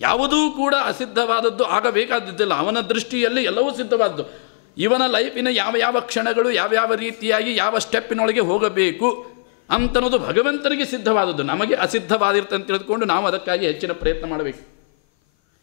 ಯಾವುದೂ ಕೂಡ ಅಸಿದ್ಧವಾದದ್ದು ಆಗಬೇಕಾದದ್ದಿಲ್ಲ. ಅವನ ದೃಷ್ಟಿಯಲ್ಲಿ ಎಲ್ಲವೂ ಸಿದ್ಧವಾದದ್ದು ಇವನ ಲೈಫಿನ ಯಾವ ಯಾವ ಕ್ಷಣಗಳು ಯಾವ್ಯಾವ ರೀತಿಯಾಗಿ, ಯಾವ ಸ್ಟೆಪ್ಪಿನೊಳಗೆ ಹೋಗಬೇಕು ಅಂತನ್ನೋದು ಭಗವಂತನಿಗೆ ಸಿದ್ಧವಾದದ್ದು. ನಮಗೆ ಅಸಿದ್ಧವಾದಿರುತ್ತೆ ಅಂತ ತಿಳಿದುಕೊಂಡು ನಾವು ಅದಕ್ಕಾಗಿ ಹೆಚ್ಚಿನ ಪ್ರಯತ್ನ ಮಾಡಬೇಕು.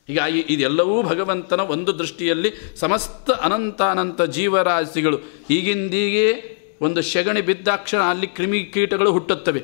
ಹೀಗಾಗಿ ಇದೆಲ್ಲವೂ ಭಗವಂತನ ಒಂದು ದೃಷ್ಟಿಯಲ್ಲಿ ಸಮಸ್ತ ಅನಂತಾನಂತ ಜೀವರಾಶಿಗಳು. ಈಗಿಂದೀಗೆ ಒಂದು ಶಗಣಿ ಬಿದ್ದಾಕ್ಷಣ ಅಲ್ಲಿ ಕ್ರಿಮಿ ಕೀಟಗಳು ಹುಟ್ಟುತ್ತವೆ.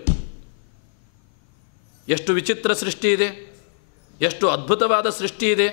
ಎಷ್ಟು ವಿಚಿತ್ರ ಸೃಷ್ಟಿ ಇದೆ, ಎಷ್ಟು ಅದ್ಭುತವಾದ ಸೃಷ್ಟಿ ಇದೆ.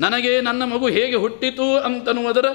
ನನಗೆ ನನ್ನ ಮಗು ಹೇಗೆ ಹುಟ್ಟಿತು ಅಂತನ್ನುವುದರ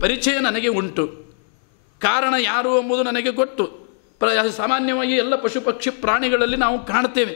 ಪರಿಚಯ ನನಗೆ ಉಂಟು. ಕಾರಣ ಯಾರು ಎಂಬುದು ನನಗೆ ಗೊತ್ತು. ಪ್ರ ಸಾಮಾನ್ಯವಾಗಿ ಎಲ್ಲ ಪಶು ಪಕ್ಷಿ ಪ್ರಾಣಿಗಳಲ್ಲಿ ನಾವು ಕಾಣ್ತೇವೆ.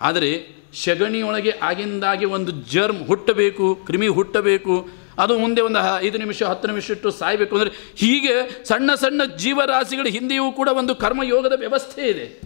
ಆದರೆ ಶಗಣಿಯೊಳಗೆ ಆಗಿಂದಾಗಿ ಒಂದು ಜರ್ಮ್ ಹುಟ್ಟಬೇಕು, ಕ್ರಿಮಿ ಹುಟ್ಟಬೇಕು ಅದು ಮುಂದೆ ಒಂದು ಐದು ನಿಮಿಷ, ಹತ್ತು ನಿಮಿಷ ಇಟ್ಟು ಸಾಯಬೇಕು ಅಂದರೆ ಹೀಗೆ ಸಣ್ಣ ಸಣ್ಣ ಜೀವರಾಶಿಗಳ ಹಿಂದೆಯೂ ಕೂಡ ಒಂದು ಕರ್ಮಯೋಗದ ವ್ಯವಸ್ಥೆ ಇದೆ.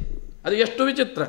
ಅದು ಎಷ್ಟು ವಿಚಿತ್ರ.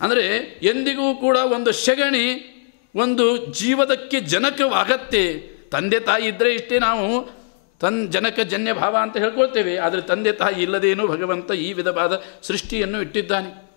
ಅಂದರೆ ಎಂದಿಗೂ ಕೂಡ ಒಂದು ಶಗಣಿ ಒಂದು ಜೀವದಕ್ಕೆ ಜನಕವಾಗತ್ತೆ. ತಂದೆ ತಾಯಿ ಇದ್ದರೆ ಇಷ್ಟೇ ನಾವು ತನ್ ಜನಕ ಜನ್ಯ ಭಾವ ಅಂತ ಹೇಳ್ಕೊಳ್ತೇವೆ. ಆದರೆ ತಂದೆ ತಾಯಿ ಇಲ್ಲದೇನೂ ಭಗವಂತ ಈ ವಿಧವಾದ ಸೃಷ್ಟಿಯನ್ನು ಇಟ್ಟಿದ್ದಾನೆ.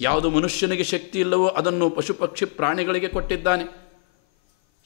ಯಾವುದು ಮನುಷ್ಯನಿಗೆ ಶಕ್ತಿ ಇಲ್ಲವೋ ಅದನ್ನು ಪಶು ಪಕ್ಷಿ ಪ್ರಾಣಿಗಳಿಗೆ ಕೊಟ್ಟಿದ್ದಾನೆ.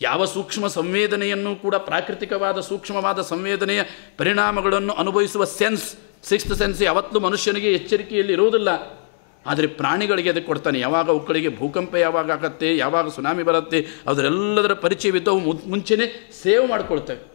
ಯಾವ ಸೂಕ್ಷ್ಮ ಸಂವೇದನೆಯನ್ನು ಕೂಡ ಪ್ರಾಕೃತಿಕವಾದ ಸೂಕ್ಷ್ಮವಾದ ಸಂವೇದನೆಯ ಪರಿಣಾಮಗಳನ್ನು ಅನುಭವಿಸುವ ಸೆನ್ಸ್, ಸಿಕ್ಸ್ತ್ ಸೆನ್ಸ್ ಯಾವತ್ತೂ ಮನುಷ್ಯನಿಗೆ ಎಚ್ಚರಿಕೆಯಲ್ಲಿ ಇರುವುದಿಲ್ಲ. ಆದರೆ ಪ್ರಾಣಿಗಳಿಗೆ ಅದಕ್ಕೆ ಕೊಡ್ತಾನೆ. ಯಾವಾಗ ಅವುಗಳಿಗೆ ಭೂಕಂಪ ಯಾವಾಗ ಆಗತ್ತೆ, ಯಾವಾಗ ಸುನಾಮಿ ಬರುತ್ತೆ, ಅದರೆಲ್ಲದರ ಪರಿಚಯವಿದ್ದು ಮುನ್- ಮುಂಚೆನೇ ಸೇವ್ ಮಾಡಿಕೊಳ್ತವೆ.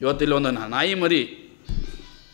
ಇವತ್ತಿಲ್ಲಿ ಒಂದು ನಾಯಿ ಮರಿ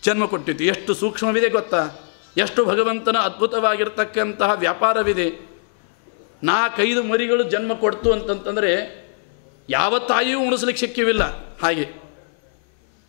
ಜನ್ಮ ಕೊಟ್ಟಿತ್ತು. ಎಷ್ಟು ಸೂಕ್ಷ್ಮವಿದೆ ಗೊತ್ತಾ? ಎಷ್ಟು ಭಗವಂತನ ಅದ್ಭುತವಾಗಿರ್ತಕ್ಕಂತಹ ವ್ಯಾಪಾರವಿದೆ. ನಾಲ್ಕೈದು ಮರಿಗಳು ಜನ್ಮ ಕೊಡ್ತು ಅಂತಂತಂದರೆ ಯಾವ ತಾಯಿಯೂ ಉಣಿಸ್ಲಿಕ್ಕೆ ಶಕ್ಯವಿಲ್ಲ. ಹಾಗೆ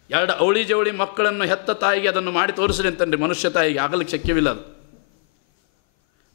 ಎರಡು ಅವಳಿ ಜವಳಿ ಮಕ್ಕಳನ್ನು ಹೆತ್ತ ತಾಯಿಗೆ ಅದನ್ನು ಮಾಡಿ ತೋರಿಸ್ರಿ ಅಂತಂದ್ರೆ ಮನುಷ್ಯ ತಾಯಿಗೆ ಆಗಲಿಕ್ಕೆ ಶಕ್ಯವಿಲ್ಲ ಅದು.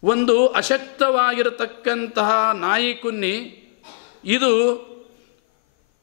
ಒಂದು ಅಶಕ್ತವಾಗಿರತಕ್ಕಂತಹ ನಾಯಿ ಕುನ್ನಿ, ಇದು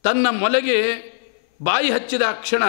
ತನ್ನ ಮೊಲೆಗೆ ಬಾಯಿ ಹಚ್ಚಿದ ಕ್ಷಣ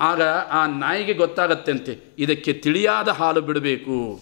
ಆಗ ಆ ನಾಯಿಗೆ ಗೊತ್ತಾಗತ್ತಂತೆ, ಇದಕ್ಕೆ ತಿಳಿಯಾದ ಹಾಲು ಬಿಡಬೇಕು.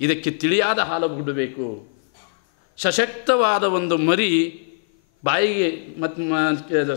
ಇದಕ್ಕೆ ತಿಳಿಯಾದ ಹಾಲು ಬಿಡಬೇಕು. ಸಶಕ್ತವಾದ ಒಂದು ಮರಿ ಬಾಯಿಗೆ ಮತ್ತು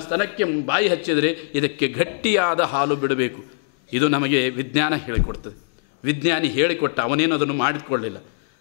ಸ್ತನಕ್ಕೆ ಬಾಯಿ ಹಚ್ಚಿದರೆ ಇದಕ್ಕೆ ಗಟ್ಟಿಯಾದ ಹಾಲು ಬಿಡಬೇಕು. ಇದು ನಮಗೆ ವಿಜ್ಞಾನ ಹೇಳಿಕೊಡ್ತದೆ. ವಿಜ್ಞಾನಿ ಹೇಳಿಕೊಟ್ಟ, ಅವನೇನು ಅದನ್ನು ಮಾಡಿಕೊಳ್ಳಿಲ್ಲ.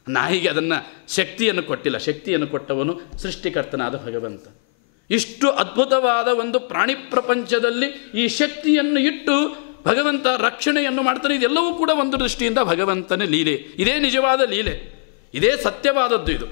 ನಾಯಿಗೆ ಅದನ್ನು ಶಕ್ತಿಯನ್ನು ಕೊಟ್ಟಿಲ್ಲ. ಶಕ್ತಿಯನ್ನು ಕೊಟ್ಟವನು ಸೃಷ್ಟಿಕರ್ತನಾದ ಭಗವಂತ. ಇಷ್ಟು ಅದ್ಭುತವಾದ ಒಂದು ಪ್ರಾಣಿ ಪ್ರಪಂಚದಲ್ಲಿ ಈ ಶಕ್ತಿಯನ್ನು ಇಟ್ಟು ಭಗವಂತ ರಕ್ಷಣೆಯನ್ನು ಮಾಡ್ತಾನೆ. ಇದೆಲ್ಲವೂ ಕೂಡ ಒಂದು ದೃಷ್ಟಿಯಿಂದ ಭಗವಂತನ ಲೀಲೆ. ಇದೇ ನಿಜವಾದ ಲೀಲೆ. ಇದೇ ಸತ್ಯವಾದದ್ದು ಇದು.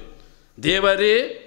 ದೇವರೇ,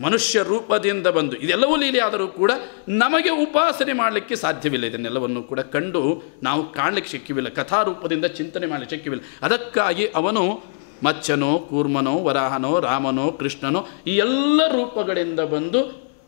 ಮನುಷ್ಯ ರೂಪದಿಂದ ಬಂದು, ಇದೆಲ್ಲವೂ ಲೀಲೆ ಆದರೂ ಕೂಡ ನಮಗೆ ಉಪಾಸನೆ ಮಾಡಲಿಕ್ಕೆ ಸಾಧ್ಯವಿಲ್ಲ. ಇದನ್ನೆಲ್ಲವನ್ನು ಕೂಡ ಕಂಡು ನಾವು ಕಾಣಲಿಕ್ಕೆ ಶಕ್ಯವಿಲ್ಲ ಕಥಾರೂಪದಿಂದ ಚಿಂತನೆ ಮಾಡಲಿಕ್ಕೆ ಶಕ್ಯವಿಲ್ಲ ಅದಕ್ಕಾಗಿ ಅವನು ಮಚ್ಚನೋ, ಕೂರ್ಮನೋ, ವರಾಹನೋ, ರಾಮನೋ, ಕೃಷ್ಣನೋ, ಈ ಎಲ್ಲ ರೂಪಗಳಿಂದ ಬಂದು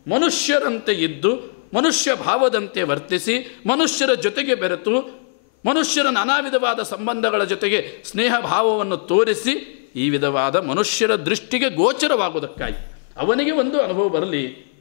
ಮನುಷ್ಯರಂತೆ ಇದ್ದು, ಮನುಷ್ಯ ಭಾವದಂತೆ ವರ್ತಿಸಿ, ಮನುಷ್ಯರ ಜೊತೆಗೆ ಬೆರೆತು, ಮನುಷ್ಯರ ನಾನಾ ವಿಧವಾದ ಸಂಬಂಧಗಳ ಜೊತೆಗೆ ಸ್ನೇಹ ಭಾವವನ್ನು ತೋರಿಸಿ ಈ ವಿಧವಾದ ಮನುಷ್ಯರ ದೃಷ್ಟಿಗೆ ಗೋಚರವಾಗುವುದಕ್ಕಾಗಿ. ಅವನಿಗೆ ಒಂದು ಅನುಭವ ಬರಲಿ.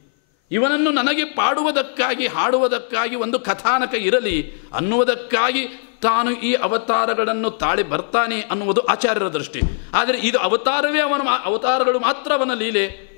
ಇವನನ್ನು ನನಗೆ ಪಾಡುವುದಕ್ಕಾಗಿ, ಹಾಡುವುದಕ್ಕಾಗಿ ಒಂದು ಕಥಾನಕ ಇರಲಿ. ಅನ್ನುವುದಕ್ಕಾಗಿ ತಾನು ಈ ಅವತಾರಗಳನ್ನು ತಾಳಿ ಬರ್ತಾನೆ ಅನ್ನುವುದು ಆಚಾರ್ಯರ ದೃಷ್ಟಿ. ಆದರೆ ಇದು ಅವತಾರವೇ ಅವನ ಅವತಾರಗಳು ಮಾತ್ರ ಅವನ ಲೀಲೆ.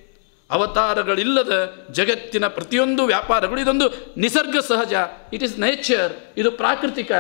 ಅವತಾರಗಳಿಲ್ಲದ ಜಗತ್ತಿನ ಪ್ರತಿಯೊಂದು ವ್ಯಾಪಾರಗಳು, ಇದೊಂದು ನಿಸರ್ಗ ಸಹಜ. ಇಟ್ ಇಸ್ ನೇಚರ್ ಇದು ಪ್ರಾಕೃತಿಕ.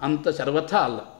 ಅಂತ ಸರ್ವಥ ಅಲ್ಲ.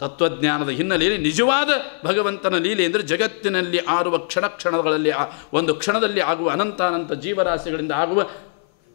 ತತ್ವಜ್ಞಾನದ ಹಿನ್ನೆಲೆಯಲ್ಲಿ ನಿಜವಾದ ಭಗವಂತನ ಲೀಲೆ ಅಂದರೆ ಜಗತ್ತಿನಲ್ಲಿ ಆರುವ ಕ್ಷಣ ಕ್ಷಣಗಳಲ್ಲಿ ಒಂದು ಕ್ಷಣದಲ್ಲಿ ಆಗುವ ಅನಂತಾನಂತ ಜೀವರಾಶಿಗಳಿಂದ ಆಗುವ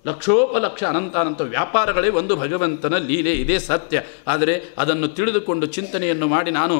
ಲಕ್ಷೋಪಲಕ್ಷ ಅನಂತಾನಂತ ವ್ಯಾಪಾರಗಳೇ ಒಂದು ಭಗವಂತನ ಲೀಲೆ, ಇದೇ ಸತ್ಯ. ಆದರೆ ಅದನ್ನು ತಿಳಿದುಕೊಂಡು ಚಿಂತನೆಯನ್ನು ಮಾಡಿ ನಾನು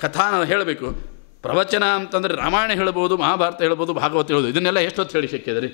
ಕಥಾನ ಹೇಳಬೇಕು. ಪ್ರವಚನ ಅಂತಂದರೆ ರಾಮಾಯಣ ಹೇಳ್ಬೋದು ಮಹಾಭಾರತ ಹೇಳ್ಬೋದು ಭಾಗವತ ಹೇಳ್ಬೋದು ಇದನ್ನೆಲ್ಲ ಎಷ್ಟೊತ್ತು ಹೇಳಿ ಸಿಕ್ಕಿದೆ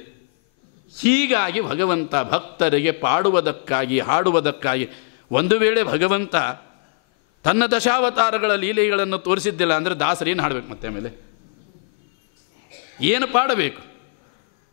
ಹೀಗಾಗಿ ಭಗವಂತ ಭಕ್ತರಿಗೆ ಪಾಡುವುದಕ್ಕಾಗಿ, ಹಾಡುವುದಕ್ಕಾಗಿ ಒಂದು ವೇಳೆ ಭಗವಂತ ತನ್ನ ದಶಾವತಾರಗಳ ಲೀಲೆಗಳನ್ನು ತೋರಿಸಿದ್ದಿಲ್ಲ ಅಂದರೆ ದಾಸರೇನು ಹಾಡಬೇಕು ಮತ್ತೆ ಆಮೇಲೆ? ಏನು ಪಾಡಬೇಕು?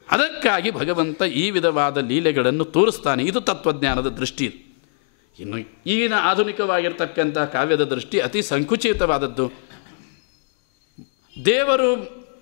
ಅದಕ್ಕಾಗಿ ಭಗವಂತ ಈ ವಿಧವಾದ ಲೀಲೆಗಳನ್ನು ತೋರಿಸ್ತಾನೆ. ಇದು ತತ್ವಜ್ಞಾನದ ದೃಷ್ಟಿ. ಇನ್ನು ಈಗಿನ ಆಧುನಿಕವಾಗಿರ್ತಕ್ಕಂಥ ಕಾವ್ಯದ ದೃಷ್ಟಿ ಅತಿ ಸಂಕುಚಿತವಾದದ್ದು. ದೇವರು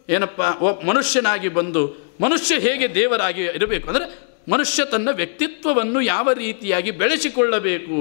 ಏನಪ್ಪ ಮನುಷ್ಯನಾಗಿ ಬಂದು ಮನುಷ್ಯ ಹೇಗೆ ದೇವರಾಗಿ ಇರಬೇಕು? ಅಂದರೆ ಮನುಷ್ಯ ತನ್ನ ವ್ಯಕ್ತಿತ್ವವನ್ನು ಯಾವ ರೀತಿಯಾಗಿ ಬೆಳೆಸಿಕೊಳ್ಳಬೇಕು?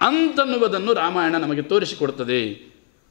ಅಂತನ್ನುವುದನ್ನು ರಾಮಾಯಣ ನಮಗೆ ತೋರಿಸಿಕೊಡ್ತದೆ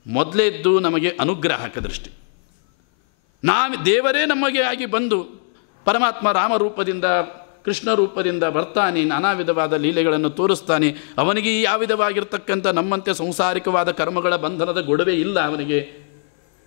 ಮೊದಲೇದ್ದು ನಮಗೆ ಅನುಗ್ರಾಹಕ ದೃಷ್ಟಿ. ನಾವು ದೇವರೇ ನಮಗೆ ಆಗಿ ಬಂದು ಪರಮಾತ್ಮ ರಾಮರೂಪದಿಂದ ಕೃಷ್ಣ ರೂಪದಿಂದ ಬರ್ತಾನೆ, ನಾನಾ ವಿಧವಾದ ಲೀಲೆಗಳನ್ನು ತೋರಿಸ್ತಾನೆ. ಅವನಿಗೆ ಯಾವ ವಿಧವಾಗಿರ್ತಕ್ಕಂಥ ನಮ್ಮಂತೆ ಸಂಸಾರಿಕವಾದ ಕರ್ಮಗಳ ಬಂಧನದ ಗೊಡವೆ ಇಲ್ಲ ಅವನಿಗೆ.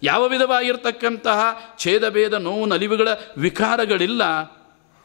ಯಾವ ವಿಧವಾಗಿರ್ತಕ್ಕಂತಹ ಛೇದಭೇದ ನೋವು ನಲಿವುಗಳ ವಿಕಾರಗಳಿಲ್ಲ.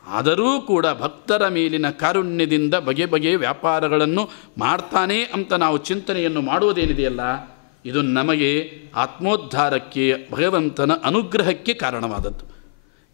ಆದರೂ ಕೂಡ ಭಕ್ತರ ಮೇಲಿನ ಕಾರುಣ್ಯದಿಂದ ಬಗೆ ಬಗೆಯ ವ್ಯಾಪಾರಗಳನ್ನು ಮಾಡ್ತಾನೆ ಅಂತ ನಾವು ಚಿಂತನೆಯನ್ನು ಮಾಡುವುದೇನಿದೆಯಲ್ಲ, ಇದು ನಮಗೆ ಆತ್ಮೋದ್ಧಾರಕ್ಕೆ, ಭಗವಂತನ ಅನುಗ್ರಹಕ್ಕೆ ಕಾರಣವಾದದ್ದು.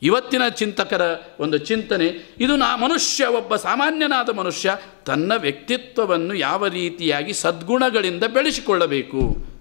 ಇವತ್ತಿನ ಚಿಂತಕರ ಒಂದು ಚಿಂತನೆ, ಇದು ನಾ ಮನುಷ್ಯ, ಒಬ್ಬ ಸಾಮಾನ್ಯನಾದ ಮನುಷ್ಯ ತನ್ನ ವ್ಯಕ್ತಿತ್ವವನ್ನು ಯಾವ ರೀತಿಯಾಗಿ ಸದ್ಗುಣಗಳಿಂದ ಬೆಳೆಸಿಕೊಳ್ಳಬೇಕು?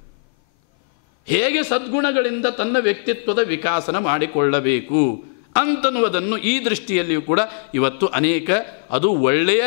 ಹೇಗೆ ಸದ್ಗುಣಗಳಿಂದ ತನ್ನ ವ್ಯಕ್ತಿತ್ವದ ವಿಕಾಸನ ಮಾಡಿಕೊಳ್ಳಬೇಕು? ಅಂತನ್ನುವುದನ್ನು ಈ ದೃಷ್ಟಿಯಲ್ಲಿಯೂ ಕೂಡ ಇವತ್ತು ಅನೇಕ, ಅದು ಒಳ್ಳೆಯ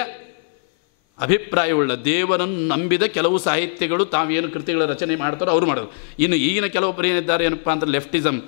ಅಭಿಪ್ರಾಯವುಳ್ಳ ದೇವರನ್ನು ನಂಬಿದ ಕೆಲವು ಸಾಹಿತ್ಯಗಳು ತಾವೇನು ಕೃತಿಗಳ ರಚನೆ ಮಾಡ್ತಾರೋ ಅವರು ಮಾಡೋದು ಇನ್ನು ಈಗಿನ ಕೆಲವೊಬ್ಬರು ಏನಿದ್ದಾರೆ ಏನಪ್ಪ ಅಂದರೆ ಲೆಫ್ಟಿಸಮ್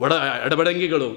ಒಡ ಎಡಬಡಂಗಿಗಳು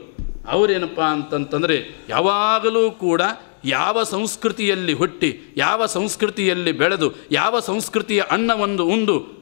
ಅವರೇನಪ್ಪ ಅಂತಂತಂದರೆ ಯಾವಾಗಲೂ ಕೂಡ ಯಾವ ಸಂಸ್ಕೃತಿಯಲ್ಲಿ ಹುಟ್ಟಿ, ಯಾವ ಸಂಸ್ಕೃತಿಯಲ್ಲಿ ಬೆಳೆದು, ಯಾವ ಸಂಸ್ಕೃತಿಯ ಅನ್ನವನ್ನು ಉಂಡು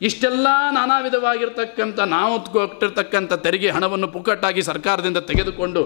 ಇಷ್ಟೆಲ್ಲ ನಾನಾ ವಿಧವಾಗಿರ್ತಕ್ಕಂಥ ನಾವು ಕೊಟ್ಟಿರ್ತಕ್ಕಂಥ ತೆರಿಗೆ ಹಣವನ್ನು ಪುಕ್ಕಟ್ಟಾಗಿ ಸರ್ಕಾರದಿಂದ ತೆಗೆದುಕೊಂಡು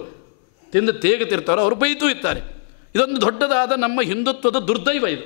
ತಿಂದು ತೇಗುತ್ತಿರ್ತಾರೋ ಅವರು ಬೈತೂ ಇರ್ತಾರೆ ಇದೊಂದು ದೊಡ್ಡದಾದ ನಮ್ಮ ಹಿಂದುತ್ವದ ದುರ್ದೈವ ಇದು.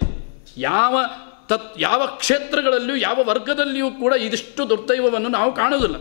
ಯಾವ ತತ್ ಯಾವ ಕ್ಷೇತ್ರಗಳಲ್ಲಿಯೂ ಯಾವ ವರ್ಗದಲ್ಲಿಯೂ ಕೂಡ ಇದಿಷ್ಟು ದುರ್ದೈವವನ್ನು ನಾವು ಕಾಣೋದಿಲ್ಲ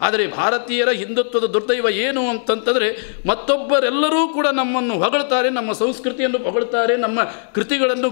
ಆದರೆ ಭಾರತೀಯರ ಹಿಂದುತ್ವದ ದುರ್ದೈವ ಏನು ಅಂತಂತಂದರೆ ಮತ್ತೊಬ್ಬರೆಲ್ಲರೂ ಕೂಡ ನಮ್ಮನ್ನು ಹೊಗಳ್ತಾರೆ, ನಮ್ಮ ಸಂಸ್ಕೃತಿಯನ್ನು ಹೊಗಳ್ತಾರೆ, ನಮ್ಮ ಕೃತಿಗಳನ್ನು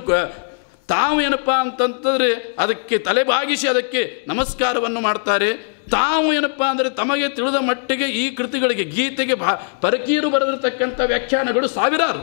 ತಾವು ಏನಪ್ಪ ಅಂತಂತಂದರೆ ಅದಕ್ಕೆ ತಲೆಬಾಗಿಸಿ ಅದಕ್ಕೆ ನಮಸ್ಕಾರವನ್ನು ಮಾಡ್ತಾರೆ. ತಾವು ಏನಪ್ಪ ಅಂದರೆ ತಮಗೆ ತಿಳಿದ ಮಟ್ಟಿಗೆ ಈ ಕೃತಿಗಳಿಗೆ ಗೀತೆಗೆ ಭಾ ಪರಕೀರು ಬರೆದಿರತಕ್ಕಂಥ ವ್ಯಾಖ್ಯಾನಗಳು ಸಾವಿರಾರು.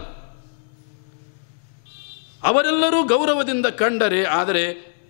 ಅವರೆಲ್ಲರೂ ಗೌರವದಿಂದ ಕಂಡರೆ ಆದರೆ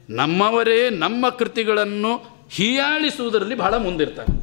ನಮ್ಮವರೇ ನಮ್ಮ ಕೃತಿಗಳನ್ನು ಹೀಯಾಳಿಸುವುದರಲ್ಲಿ ಬಹಳ ಮುಂದಿರ್ತಾರೆ.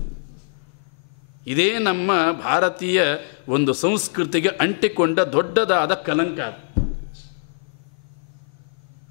ಇದೇ ನಮ್ಮ ಭಾರತೀಯ ಒಂದು ಸಂಸ್ಕೃತಿಗೆ ಅಂಟಿಕೊಂಡ ದೊಡ್ಡದಾದ ಕಲಂಕ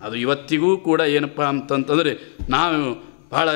ಅದು. ಇವತ್ತಿಗೂ ಕೂಡ ಏನಪ್ಪ ಅಂತಂತಂದರೆ ನಾವು ಬಹಳ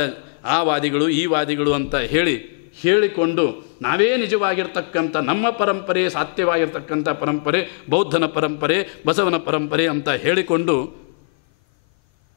ಆ ವಾದಿಗಳು, ಈ ವಾದಿಗಳು ಅಂತ ಹೇಳಿ, ಹೇಳಿಕೊಂಡು ನಾವೇ ನಿಜವಾಗಿರ್ತಕ್ಕಂಥ ನಮ್ಮ ಪರಂಪರೆ, ಸಾಧ್ಯವಾಗಿರ್ತಕ್ಕಂಥ ಪರಂಪರೆ, ಬೌದ್ಧನ ಪರಂಪರೆ, ಬಸವನ ಪರಂಪರೆ ಅಂತ ಹೇಳಿಕೊಂಡು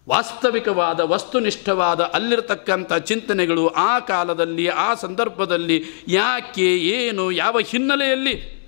ವಾಸ್ತವಿಕವಾದ, ವಸ್ತುನಿಷ್ಠವಾದ ಅಲ್ಲಿರತಕ್ಕಂಥ ಚಿಂತನೆಗಳು ಆ ಕಾಲದಲ್ಲಿ, ಆ ಸಂದರ್ಭದಲ್ಲಿ ಯಾಕೆ, ಏನು, ಯಾವ ಹಿನ್ನೆಲೆಯಲ್ಲಿ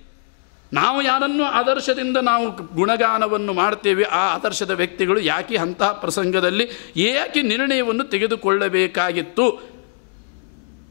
ನಾವು ಯಾರನ್ನು ಆದರ್ಶದಿಂದ ನಾವು ಗುಣಗಾನವನ್ನು ಮಾಡ್ತೇವೆ, ಆ ಆದರ್ಶದ ವ್ಯಕ್ತಿಗಳು ಯಾಕೆ ಅಂತಹ ಪ್ರಸಂಗದಲ್ಲಿ ಏಕೆ ನಿರ್ಣಯವನ್ನು ತೆಗೆದುಕೊಳ್ಳಬೇಕಾಗಿತ್ತು?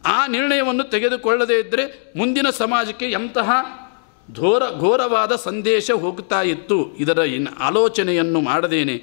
ಆ ನಿರ್ಣಯವನ್ನು ತೆಗೆದುಕೊಳ್ಳದೇ ಇದ್ದರೆ ಮುಂದಿನ ಸಮಾಜಕ್ಕೆ ಎಂತಹ ಘೋರ, ಘೋರವಾದ ಸಂದೇಶ ಹೋಗ್ತಾ ಇತ್ತು? ಇದರ ಇನ್ ಆಲೋಚನೆಯನ್ನು ಮಾಡದೇನೆ.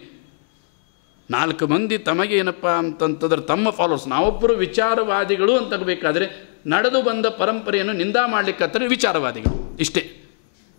ನಾಲ್ಕು ಮಂದಿ ತಮಗೆ ಏನಪ್ಪ ಅಂತಂತಂದ್ರೆ ತಮ್ಮ ಫಾಲೋವರ್ಸ್ ನಾವೊಬ್ಬರು ವಿಚಾರವಾದಿಗಳು ಅಂತ ಬೇಕಾದರೆ ನಡೆದು ಬಂದ ಪರಂಪರೆಯನ್ನು ನಿಂದ ಮಾಡಲಿಕ್ಕೆ ವಿಚಾರವಾದಿಗಳು, ಇಷ್ಟೇ.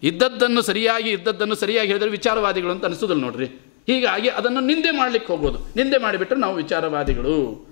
ಇದ್ದದ್ದನ್ನು ಸರಿಯಾಗಿ ಇದ್ದದ್ದನ್ನು ಸರಿಯಾಗಿ ಹೇಳಿದ್ರೆ ವಿಚಾರವಾದಿಗಳು ಅಂತ ಅನಿಸೋದಿಲ್ಲ ನೋಡ್ರಿ. ಹೀಗಾಗಿ ಅದನ್ನು ನಿಂದೆ ಮಾಡಲಿಕ್ಕೆ ಹೋಗೋದು ನಿಂದೆ ಮಾಡಿಬಿಟ್ರೆ ನಾವು ವಿಚಾರವಾದಿಗಳು.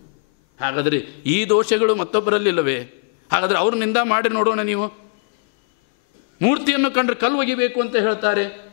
ಹಾಗಾದರೆ ಈ ದೋಷಗಳು ಮತ್ತೊಬ್ಬರಲ್ಲಿಲ್ಲವೇ ಹಾಗಾದರೆ ಅವ್ರ ನಿಂದ ಮಾಡಿ ನೋಡೋಣ ನೀವು. ಮೂರ್ತಿಯನ್ನು ಕಂಡ್ರೆ ಕಲ್ಲು ಒಗಿಬೇಕು ಅಂತ ಹೇಳ್ತಾರೆ.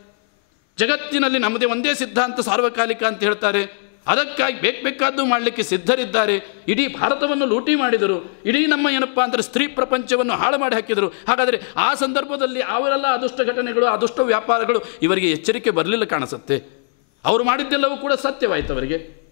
ಜಗತ್ತಿನಲ್ಲಿ ನಮ್ಮದೇ ಒಂದೇ ಸಿದ್ಧಾಂತ ಸಾರ್ವಕಾಲಿಕ ಅಂತ ಹೇಳ್ತಾರೆ. ಅದಕ್ಕಾಗಿ ಬೇಕು ಬೇಕಾದ್ದು ಮಾಡಲಿಕ್ಕೆ ಸಿದ್ಧರಿದ್ದಾರೆ. ಇಡೀ ಭಾರತವನ್ನು ಲೂಟಿ ಮಾಡಿದರು. ಇಡೀ ನಮ್ಮ ಏನಪ್ಪ ಅಂದರೆ ಸ್ತ್ರೀ ಪ್ರಪಂಚವನ್ನು ಹಾಳು ಮಾಡಿ ಹಾಕಿದರು. ಹಾಗಾದರೆ ಆ ಸಂದರ್ಭದಲ್ಲಿ ಅವರೆಲ್ಲ ಅದೃಷ್ಟ ಘಟನೆಗಳು, ಅದುಷ್ಟ ವ್ಯಾಪಾರಗಳು ಇವರಿಗೆ ಎಚ್ಚರಿಕೆ ಬರಲಿಲ್ಲ ಕಾಣಿಸುತ್ತೆ. ಅವರು ಮಾಡಿದ್ದೆಲ್ಲವೂ ಕೂಡ ಸತ್ಯವಾಯಿತು ಅವರಿಗೆ.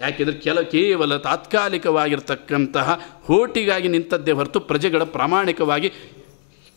ಯಾಕೆಂದರೆ ಕೆಲ ಕೇವಲ ತಾತ್ಕಾಲಿಕವಾಗಿರ್ತಕ್ಕಂತಹ ಹೋಟಿಗಾಗಿ ನಿಂತದ್ದೇ ಹೊರತು ಪ್ರಜೆಗಳ ಪ್ರಾಮಾಣಿಕವಾಗಿ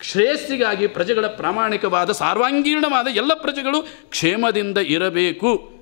ಶ್ರೇಯಸ್ಸಿಗಾಗಿ ಪ್ರಜೆಗಳ ಪ್ರಾಮಾಣಿಕವಾದ ಸಾರ್ವಾಂಗೀರ್ಣವಾದ ಎಲ್ಲ ಪ್ರಜೆಗಳು ಕ್ಷೇಮದಿಂದ ಇರಬೇಕು.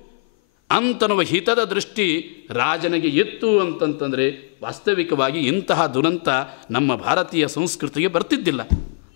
ಅಂತನ್ನುವ ಹಿತದ ದೃಷ್ಟಿ ರಾಜನಿಗೆ ಎತ್ತು ಅಂತಂತಂದರೆ ವಾಸ್ತವಿಕವಾಗಿ ಇಂತಹ ದುರಂತ ನಮ್ಮ ಭಾರತೀಯ ಸಂಸ್ಕೃತಿಗೆ ಬರ್ತಿದ್ದಿಲ್ಲ.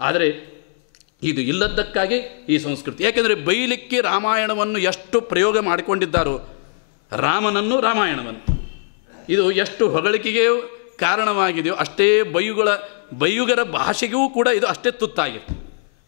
ಆದರೆ ಇದು ಇಲ್ಲದ್ದಕ್ಕಾಗಿ ಈ ಸಂಸ್ಕೃತಿ, ಯಾಕೆಂದರೆ ಬೈಲಿಕ್ಕೆ ರಾಮಾಯಣವನ್ನು ಎಷ್ಟು ಪ್ರಯೋಗ ಮಾಡಿಕೊಂಡಿದ್ದಾರೋ ರಾಮನನ್ನು ರಾಮಾಯಣವನ್ನು ಇದು ಎಷ್ಟು ಹೊಗಳಿಕೆಗೆ ಕಾರಣವಾಗಿದೆಯೋ ಅಷ್ಟೇ ಬೈಯುಗಳ ಬೈಯುಗರ ಭಾಷೆಗೂ ಕೂಡ ಇದು ಅಷ್ಟೇ ತುತ್ತಾಗಿತ್ತು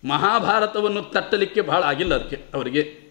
ಮಹಾಭಾರತವನ್ನು ತಟ್ಟಲಿಕ್ಕೆ ಬಹಳ ಆಗಿಲ್ಲ ಅದಕ್ಕೆ ಅವರಿಗೆ.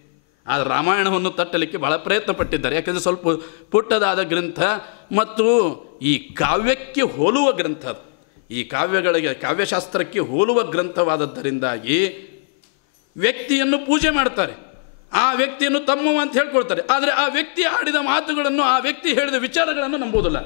ಆ ರಾಮಾಯಣವನ್ನು ತಟ್ಟಲಿಕ್ಕೆ ಬಹಳ ಪ್ರಯತ್ನ ಪಟ್ಟಿದ್ದಾರೆ ಯಾಕೆಂದರೆ ಸ್ವಲ್ಪ ಪುಟ್ಟದಾದ ಗ್ರಂಥ ಮತ್ತು ಈ ಕಾವ್ಯಕ್ಕೆ ಹೋಲುವ ಗ್ರಂಥ. ಈ ಕಾವ್ಯಗಳಿಗೆ, ಕಾವ್ಯಶಾಸ್ತ್ರಕ್ಕೆ ಹೋಲುವ ಗ್ರಂಥವಾದದ್ದರಿಂದಾಗಿ ವ್ಯಕ್ತಿಯನ್ನು ಪೂಜೆ ಮಾಡ್ತಾರೆ. ಆ ವ್ಯಕ್ತಿಯನ್ನು ತಮ್ಮ ಅಂತ ಹೇಳ್ಕೊಳ್ತಾರೆ. ಆದರೆ ಆ ವ್ಯಕ್ತಿ ಆಡಿದ ಮಾತುಗಳನ್ನು, ಆ ವ್ಯಕ್ತಿ ಹೇಳಿದ ವಿಚಾರಗಳನ್ನು ನಂಬುವುದಿಲ್ಲ.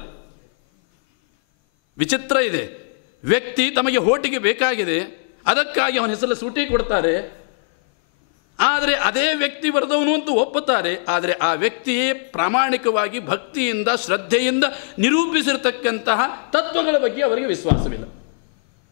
ವಿಚಿತ್ರ ಇದೆ. ವ್ಯಕ್ತಿ ತಮಗೆ ಹೋಟಿಗೆ ಬೇಕಾಗಿದೆ. ಅದಕ್ಕಾಗಿ ಅವನ ಹೆಸರು ಸೂಟಿ ಕೊಡ್ತಾರೆ. ಆದರೆ ಅದೇ ವ್ಯಕ್ತಿ ಬರೆದವನು ಅಂತ ಒಪ್ಪುತ್ತಾರೆ. ಆದರೆ ಆ ವ್ಯಕ್ತಿಯೇ ಪ್ರಾಮಾಣಿಕವಾಗಿ ಭಕ್ತಿಯಿಂದ, ಶ್ರದ್ಧೆಯಿಂದ ನಿರೂಪಿಸಿರ್ತಕ್ಕಂತಹ ತತ್ವಗಳ ಬಗ್ಗೆ ಅವರಿಗೆ ವಿಶ್ವಾಸವಿಲ್ಲ.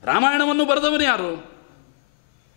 ರಾಮಾಯಣವನ್ನು ಬರೆದವನು ಯಾರು?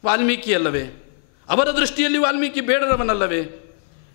ವಾಲ್ಮೀಕಿ ಅಲ್ಲವೇ? ಅವರ ದೃಷ್ಟಿಯಲ್ಲಿ ವಾಲ್ಮೀಕಿ ಬೇಡರವನಲ್ಲವೇ?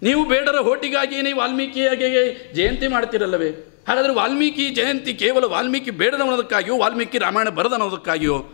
ನೀವು ಬೇಡರ ಹೋಟಿಗಾಗಿಯೇ ವಾಲ್ಮೀಕಿಯಾಗೆ ಜಯಂತಿ ಮಾಡ್ತಿರಲ್ಲವೇ? ಹಾಗಾದರೆ ವಾಲ್ಮೀಕಿ ಜಯಂತಿ ಕೇವಲ ವಾಲ್ಮೀಕಿ ಬೇಡದವನೋದಕ್ಕಾಗಿಯೋ ವಾಲ್ಮೀಕಿ ರಾಮಾಯಣ ಬರೆದನೋದಕ್ಕಾಗಿಯೋ?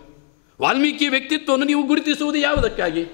ವಾಲ್ಮೀಕಿ ವ್ಯಕ್ತಿತ್ವವನ್ನು ನೀವು ಗುರುತಿಸುವುದು ಯಾವುದಕ್ಕಾಗಿ?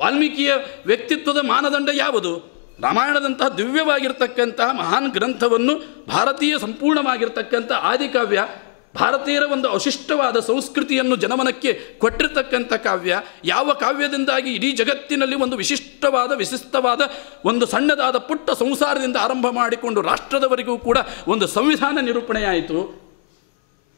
ವಾಲ್ಮೀಕಿಯ ವ್ಯಕ್ತಿತ್ವದ ಮಾನದಂಡ ಯಾವುದು? ರಾಮಾಯಣದಂತಹ ದಿವ್ಯವಾಗಿರ್ತಕ್ಕಂತಹ ಮಹಾನ್ ಗ್ರಂಥವನ್ನು ಭಾರತೀಯ ಸಂಪೂರ್ಣವಾಗಿರ್ತಕ್ಕಂಥ ಆದಿಕಾವ್ಯ, ಭಾರತೀಯರ ಒಂದು ಅಶಿಷ್ಟವಾದ ಸಂಸ್ಕೃತಿಯನ್ನು ಜನಮನಕ್ಕೆ ಕೊಟ್ಟಿರ್ತಕ್ಕಂಥ ಕಾವ್ಯ, ಯಾವ ಕಾವ್ಯದಿಂದಾಗಿ ಇಡೀ ಜಗತ್ತಿನಲ್ಲಿ ಒಂದು ವಿಶಿಷ್ಟವಾದ ವಿಶಿಷ್ಟವಾದ, ಒಂದು ಸಣ್ಣದಾದ ಪುಟ್ಟ ಸಂಸಾರದಿಂದ ಆರಂಭ ಮಾಡಿಕೊಂಡು ರಾಷ್ಟ್ರದವರೆಗೂ ಕೂಡ ಒಂದು ಸಂವಿಧಾನ ನಿರೂಪಣೆಯಾಯಿತು.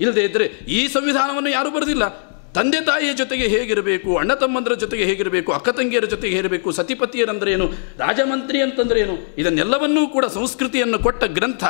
ಇಲ್ಲದೇ ಇದ್ದರೆ ಈ ಸಂವಿಧಾನವನ್ನು ಯಾರೂ ಬರೆದಿಲ್ಲ. ತಂದೆ ತಾಯಿಯ ಜೊತೆಗೆ ಹೇಗಿರಬೇಕು, ಅಣ್ಣ ತಮ್ಮಂದರ ಜೊತೆಗೆ ಹೇಗಿರಬೇಕು, ಅಕ್ಕ ತಂಗಿಯರ ಜೊತೆಗೆ ಹೇಗಿರಬೇಕು ಸತಿಪತಿಯರಂದ್ರೇನು ರಾಜಮಂತ್ರಿ ಅಂತಂದ್ರೇನು ಇದನ್ನೆಲ್ಲವನ್ನೂ ಕೂಡ ಸಂಸ್ಕೃತಿಯನ್ನು ಕೊಟ್ಟ ಗ್ರಂಥ.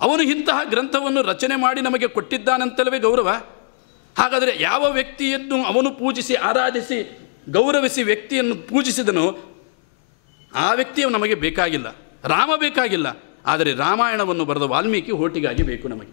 ಅವನು ಇಂತಹ ಗ್ರಂಥವನ್ನು ರಚನೆ ಮಾಡಿ ನಮಗೆ ಕೊಟ್ಟಿದ್ದಾನಂತಲವೇ ಗೌರವ. ಹಾಗಾದರೆ ಯಾವ ವ್ಯಕ್ತಿಯನ್ನು ಅವನು ಪೂಜಿಸಿ, ಆರಾಧಿಸಿ, ಗೌರವಿಸಿ ವ್ಯಕ್ತಿಯನ್ನು ಪೂಜಿಸಿದನು, ಆ ವ್ಯಕ್ತಿಯು ನಮಗೆ ಬೇಕಾಗಿಲ್ಲ, ರಾಮ ಬೇಕಾಗಿಲ್ಲ. ಆದರೆ ರಾಮಾಯಣವನ್ನು ಬರೆದ ವಾಲ್ಮೀಕಿ ಹೋಟಿಗಾಗಿ ಬೇಕು ನಮಗೆ.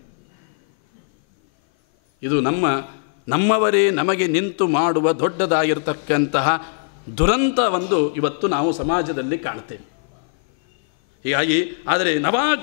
ಇದು ನಮ್ಮ ನಮ್ಮವರೇ ನಮಗೆ ನಿಂತು ಮಾಡುವ ದೊಡ್ಡದಾಗಿರ್ತಕ್ಕಂತಹ ದುರಂತ ಒಂದು ಇವತ್ತು ನಾವು ಸಮಾಜದಲ್ಲಿ ಕಾಣ್ತೇವೆ. ಹೀಗಾಗಿ, ಆದರೆ ನವಾ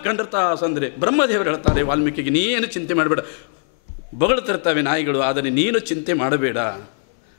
ಅಂದರೆ ಬ್ರಹ್ಮದೇವರು ಹೇಳ್ತಾರೆ ವಾಲ್ಮೀಕಿಗೆ, ನೀನು ಚಿಂತೆ ಮಾಡಬೇಡ. ಬಗಳ್ತಿರ್ತವೆ ನಾಯಿಗಳು, ಆದರೆ ನೀನು ಚಿಂತೆ ಮಾಡಬೇಡ.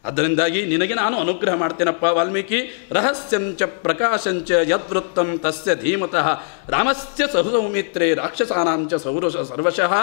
ಅದರಿಂದಾಗಿ ನಿನಗೆ ನಾನು ಅನುಗ್ರಹ ಮಾಡ್ತೇನಪ್ಪ ವಾಲ್ಮೀಕಿ. ರಹಸ್ಯಂಚ ಪ್ರಕಾಶಂಚ ಯದ್ವೃತ್ತಂ ತಸ್ಯ ಧೀಮತಃ. ರಾಮಸ್ಯ ಸಹುಸೌಮಿತ್ರೇ ರಾಕ್ಷಸಾನಾಂಚ ಸೌರಶ ಸರ್ವಶಃ.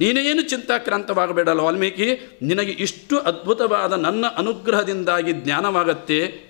ನೀನೇನು ಚಿಂತಾಕ್ರಾಂತವಾಗಬೇಡಲ್ಲ ವಾಲ್ಮೀಕಿ, ನಿನಗೆ ಇಷ್ಟು ಅದ್ಭುತವಾದ ನನ್ನ ಅನುಗ್ರಹದಿಂದಾಗಿ ಜ್ಞಾನವಾಗತ್ತೆ.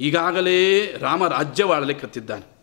ಈಗಾಗಲೇ ರಾಮ ರಾಜ್ಯವಾಳಲಿಕ್ಕತ್ತಿದ್ದಾನೆ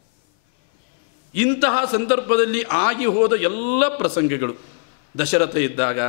ಇಂತಹ ಸಂದರ್ಭದಲ್ಲಿ ಆಗಿ ಹೋದ ಎಲ್ಲ ಪ್ರಸಂಗಗಳು. ದಶರಥ ಇದ್ದಾಗ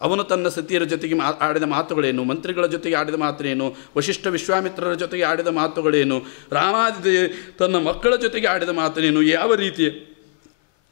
ಅವನು ತನ್ನ ಸತಿಯರ ಜೊತೆಗೆ ಮಾ, ಆಡಿದ ಮಾತುಗಳೇನು? ಮಂತ್ರಿಗಳ ಜೊತೆಗೆ ಆಡಿದ ಮಾತೇನು ವಶಿಷ್ಠ ವಿಶ್ವಾಮಿತ್ರರ ಜೊತೆಗೆ ಆಡಿದ ಮಾತುಗಳೇನು? ರಾಮಾದಿ ತನ್ನ ಮಕ್ಕಳ ಜೊತೆಗೆ ಆಡಿದ ಮಾತನೇನು ಯಾವ ರೀತಿ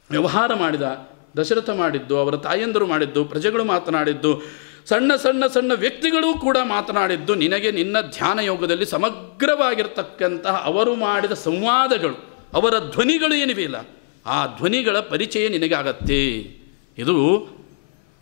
ವ್ಯವಹಾರ ಮಾಡಿದ? ದಶರಥ ಮಾಡಿದ್ದು, ಅವರ ತಾಯಂದರು ಮಾಡಿದ್ದು, ಪ್ರಜೆಗಳು ಮಾತನಾಡಿದ್ದು, ಸಣ್ಣ ಸಣ್ಣ ಸಣ್ಣ ವ್ಯಕ್ತಿಗಳೂ ಕೂಡ ಮಾತನಾಡಿದ್ದು, ನಿನಗೆ ನಿನ್ನ ಧ್ಯಾನ ಯೋಗದಲ್ಲಿ ಸಮಗ್ರವಾಗಿರ್ತಕ್ಕಂತಹ ಅವರು ಮಾಡಿದ ಸಂವಾದಗಳು, ಅವರ ಧ್ವನಿಗಳು ಏನಿವೆಯಲ್ಲ ಆ ಧ್ವನಿಗಳ ಪರಿಚಯ ನಿನಗಾಗತ್ತೆ. ಇದು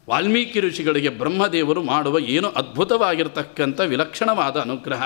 ವಾಲ್ಮೀಕಿ ಋಷಿಗಳಿಗೆ ಬ್ರಹ್ಮದೇವರು ಮಾಡುವ ಏನು ಅದ್ಭುತವಾಗಿರ್ತಕ್ಕಂಥ ವಿಲಕ್ಷಣವಾದ ಅನುಗ್ರಹ.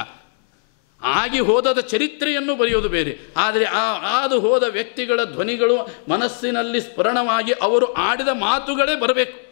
ಆಗಿ ಹೋದದ ಚರಿತ್ರೆಯನ್ನು ಬರೆಯೋದು ಬೇರೆ. ಆದರೆ ಆ ಆದು ಹೋದ ವ್ಯಕ್ತಿಗಳ ಧ್ವನಿಗಳು ಮನಸ್ಸಿನಲ್ಲಿ ಸ್ಫುರಣವಾಗಿ ಅವರು ಆಡಿದ ಮಾತುಗಳೇ ಬರಬೇಕು.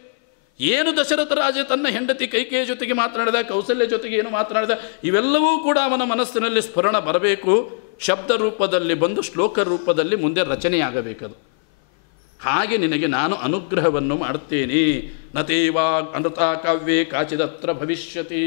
ಏನು ದಶರಥ ರಾಜ ತನ್ನ ಹೆಂಡತಿ ಕೈಕೇಯ ಜೊತೆಗೆ ಮಾತನಾಡಿದ, ಕೌಸಲ್ಯ ಜೊತೆಗೆ ಏನು ಮಾತನಾಡಿದ, ಇವೆಲ್ಲವೂ ಕೂಡ ಅವನ ಮನಸ್ಸಿನಲ್ಲಿ ಸ್ಫುರಣ ಬರಬೇಕು. ಶಬ್ದ ರೂಪದಲ್ಲಿ ಬಂದು ಶ್ಲೋಕ ರೂಪದಲ್ಲಿ ಮುಂದೆ ರಚನೆಯಾಗಬೇಕದು. ಹಾಗೆ ನಿನಗೆ ನಾನು ಅನುಗ್ರಹವನ್ನು ಮಾಡುತ್ತೇನೆ ನತೇವಾ ಅನೃತ ಕಾವ್ಯೇ ಕಾಚಿದತ್ರ ಭವಿಷ್ಯತಿ.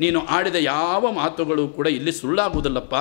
ನೀನು ಆಡಿದ ಯಾವ ಮಾತುಗಳು ಕೂಡ ಇಲ್ಲಿ ಸುಳ್ಳಾಗುವುದಿಲ್ಲಪ್ಪ.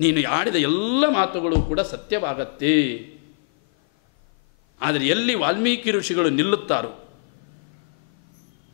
ನೀನು ಆಡಿದ ಎಲ್ಲ ಮಾತುಗಳು ಕೂಡ ಸತ್ಯವಾಗತ್ತೆ. ಆದರೆ ಎಲ್ಲಿ ವಾಲ್ಮೀಕಿ ಋಷಿಗಳು ನಿಲ್ಲುತ್ತಾರೋ?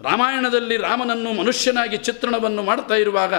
ರಾಮಾಯಣದಲ್ಲಿ ರಾಮನನ್ನು ಮನುಷ್ಯನಾಗಿ ಚಿತ್ರಣವನ್ನು ಮಾಡ್ತಾ ಇರುವಾಗ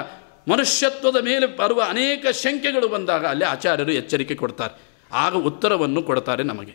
ಮನುಷ್ಯತ್ವದ ಮೇಲೆ ಬರುವ ಅನೇಕ ಶಂಕೆಗಳು ಬಂದಾಗ ಅಲ್ಲಿ ಆಚಾರ್ಯರು ಎಚ್ಚರಿಕೆ ಕೊಡ್ತಾರೆ. ಆಗ ಉತ್ತರವನ್ನು ಕೊಡ್ತಾರೆ ನಮಗೆ.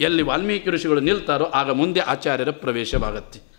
ಎಲ್ಲಿ ವಾಲ್ಮೀಕಿ ಋಷಿಗಳು ನಿಲ್ತಾರೋ ಆಗ ಮುಂದೆ ಆಚಾರ್ಯರ ಪ್ರವೇಶವಾಗತ್ತೆ.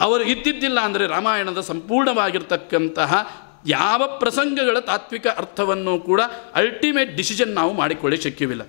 ಅವರು ಇದ್ದಿದ್ದಿಲ್ಲ ಅಂದರೆ ರಾಮಾಯಣದ ಸಂಪೂರ್ಣವಾಗಿರ್ತಕ್ಕಂತಹ ಯಾವ ಪ್ರಸಂಗಗಳ ತಾತ್ವಿಕ ಅರ್ಥವನ್ನು ಕೂಡ ಅಲ್ಟಿಮೇಟ್ ಡಿಸಿಷನ್ ನಾವು ಮಾಡಿಕೊಳ್ಳಿ ಶಕ್ಯವಿಲ್ಲ.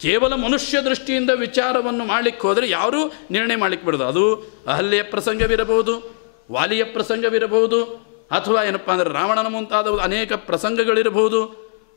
ಕೇವಲ ಮನುಷ್ಯ ದೃಷ್ಟಿಯಿಂದ ವಿಚಾರವನ್ನು ಮಾಡಲಿಕ್ಕೆ ಹೋದರೆ ಯಾರೂ ನಿರ್ಣಯ ಮಾಡಲಿಕ್ಕೆ ಬಿಡೋದು ಅದು ಅಹಲ್ಯ ಪ್ರಸಂಗವಿರಬಹುದು, ವಾಲಿಯ ಪ್ರಸಂಗವಿರಬಹುದು, ಅಥವಾ ಏನಪ್ಪ ಅಂದರೆ ರಾವಣನ ಮುಂತಾದ ಅನೇಕ ಪ್ರಸಂಗಗಳಿರಬಹುದು,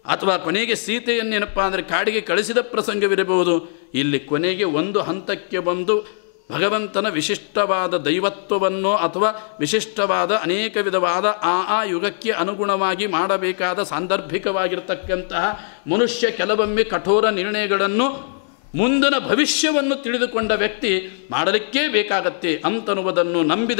ಅಥವಾ ಕೊನೆಗೆ ಸೀತೆಯನ್ನು ಏನಪ್ಪ ಅಂದರೆ ಕಾಡಿಗೆ ಕಳಿಸಿದ ಪ್ರಸಂಗವಿರಬಹುದು. ಇಲ್ಲಿ ಕೊನೆಗೆ ಒಂದು ಹಂತಕ್ಕೆ ಬಂದು ಭಗವಂತನ ವಿಶಿಷ್ಟವಾದ ದೈವತ್ವವನ್ನು ಅಥವಾ ವಿಶಿಷ್ಟವಾದ ಅನೇಕ ವಿಧವಾದ ಆ ಆ ಯುಗಕ್ಕೆ ಅನುಗುಣವಾಗಿ ಮಾಡಬೇಕಾದ ಸಾಂದರ್ಭಿಕವಾಗಿರ್ತಕ್ಕಂತಹ ಮನುಷ್ಯ ಕೆಲವೊಮ್ಮೆ ಕಠೋರ ನಿರ್ಣಯಗಳನ್ನು ಮುಂದಿನ ಭವಿಷ್ಯವನ್ನು ತಿಳಿದುಕೊಂಡ ವ್ಯಕ್ತಿ ಮಾಡಲಿಕ್ಕೇ ಬೇಕಾಗತ್ತೆ ಅಂತನ್ನುವುದನ್ನು ನಂಬಿದ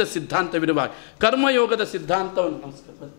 ಸಿದ್ಧಾಂತವಿರುವ ಕರ್ಮಯೋಗದ ಸಿದ್ಧಾಂತವನ್ನು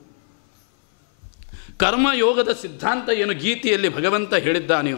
ಕರ್ಮಯೋಗದ ಸಿದ್ಧಾಂತ ಏನು ಗೀತೆಯಲ್ಲಿ ಭಗವಂತ ಹೇಳಿದ್ದಾನೆಯೋ,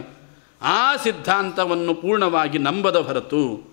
ಆ ಸಿದ್ಧಾಂತವನ್ನು ಪೂರ್ಣವಾಗಿ ನಂಬದ ಹೊರತು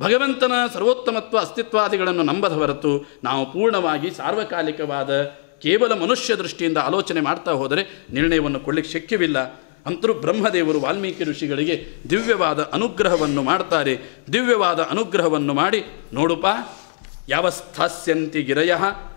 ಭಗವಂತನ ಸರ್ವೋತ್ತಮತ್ವ ಅಸ್ತಿತ್ವಾದಿಗಳನ್ನು ನಂಬದ ಹೊರತು ನಾವು ಪೂರ್ಣವಾಗಿ ಸಾರ್ವಕಾಲಿಕವಾದ ಕೇವಲ ಮನುಷ್ಯ ದೃಷ್ಟಿಯಿಂದ ಆಲೋಚನೆ ಮಾಡ್ತಾ ಹೋದರೆ ನಿರ್ಣಯವನ್ನು ಕೊಡಲಿಕ್ಕೆ ಶಕ್ಯವಿಲ್ಲ. ಅಂತರೂ ಬ್ರಹ್ಮದೇವರು ವಾಲ್ಮೀಕಿ ಋಷಿಗಳಿಗೆ ದಿವ್ಯವಾದ ಅನುಗ್ರಹವನ್ನು ಮಾಡ್ತಾರೆ. ದಿವ್ಯವಾದ ಅನುಗ್ರಹವನ್ನು ಮಾಡಿ, ನೋಡುಪ ಯಾವ ಸ್ಥಾಸ್ಯಂತಿ ಗಿರಯ,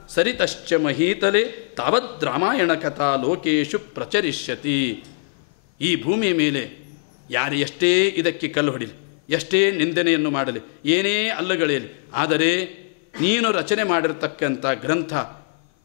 ಸರಿತಶ್ಚ ಮಹೀತಲೆ ತಾವದ್ ರಾಮಾಯಣ ಕಥಾ ಲೋಕೇಶು ಪ್ರಚರಿಷ್ಯತಿ. ಈ ಭೂಮಿಯ ಮೇಲೆ ಯಾರು ಎಷ್ಟೇ ಇದಕ್ಕೆ ಕಲ್ಲು ಹೊಡಿಲಿ ಎಷ್ಟೇ ನಿಂದನೆಯನ್ನು ಮಾಡಲಿ, ಏನೇ ಅಲ್ಲಗಳೆಯಲಿ, ಆದರೆ ನೀನು ರಚನೆ ಮಾಡಿರತಕ್ಕಂಥ ಗ್ರಂಥ,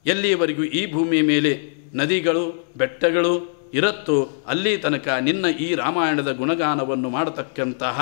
ಎಲ್ಲಿಯವರೆಗೂ ಈ ಭೂಮಿಯ ಮೇಲೆ ನದಿಗಳು, ಬೆಟ್ಟಗಳು ಇರತ್ತೋ, ಅಲ್ಲಿ ತನಕ ನಿನ್ನ ಈ ರಾಮಾಯಣದ ಗುಣಗಾನವನ್ನು ಮಾಡತಕ್ಕಂತಹ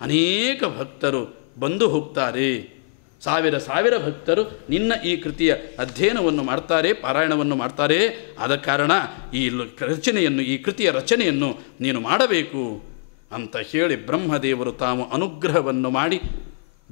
ಅನೇಕ ಭಕ್ತರು ಬಂದು ಹೋಗ್ತಾರೆ. ಸಾವಿರ ಸಾವಿರ ಭಕ್ತರು ನಿನ್ನ ಈ ಕೃತಿಯ ಅಧ್ಯಯನವನ್ನು ಮಾಡ್ತಾರೆ, ಪಾರಾಯಣವನ್ನು ಮಾಡ್ತಾರೆ. ಆದ ಕಾರಣ ಈ ರಚನೆಯನ್ನು, ಈ ಕೃತಿಯ ರಚನೆಯನ್ನು ನೀನು ಮಾಡಬೇಕು. ಅಂತ ಹೇಳಿ ಬ್ರಹ್ಮದೇವರು ತಾವು ಅನುಗ್ರಹವನ್ನು ಮಾಡಿ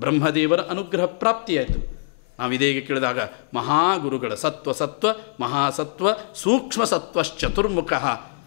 ಬ್ರಹ್ಮದೇವರ ಅನುಗ್ರಹ ಪ್ರಾಪ್ತಿಯಾಯಿತು. ನಾವು ಇದೇಗೆ ಕೇಳಿದಾಗ, ಮಹಾಗುರುಗಳ ಸತ್ವ ಸತ್ವ, ಮಹಾಸತ್ವ, ಸೂಕ್ಷ್ಮ ಸತ್ವಶ್ಚತುರ್ಮುಖ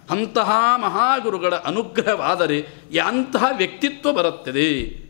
ಅಂತಹ ಮಹಾಗುರುಗಳ ಅನುಗ್ರಹವಾದರೆ ಅಂತಹ ವ್ಯಕ್ತಿತ್ವ ಬರುತ್ತದೆ.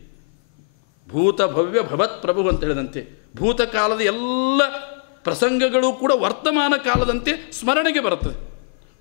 ಭೂತ ಭವ್ಯ ಭವತ್ ಪ್ರಭು ಅಂತ ಹೇಳಿದಂತೆ, ಭೂತಕಾಲದ ಎಲ್ಲ ಪ್ರಸಂಗಗಳು ಕೂಡ ವರ್ತಮಾನ ಕಾಲದಂತೆ ಸ್ಮರಣೆಗೆ ಬರುತ್ತದೆ.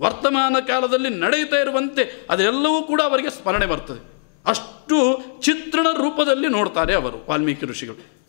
ವರ್ತಮಾನ ಕಾಲದಲ್ಲಿ ನಡೆಯುತ್ತಾ ಇರುವಂತೆ ಅದೆಲ್ಲವೂ ಕೂಡ ಅವರಿಗೆ ಸ್ಮರಣೆ ಬರ್ತದೆ. ಅಷ್ಟು ಚಿತ್ರಣ ರೂಪದಲ್ಲಿ ನೋಡ್ತಾರೆ ಅವರು ವಾಲ್ಮೀಕಿ ಋಷಿಗಳು.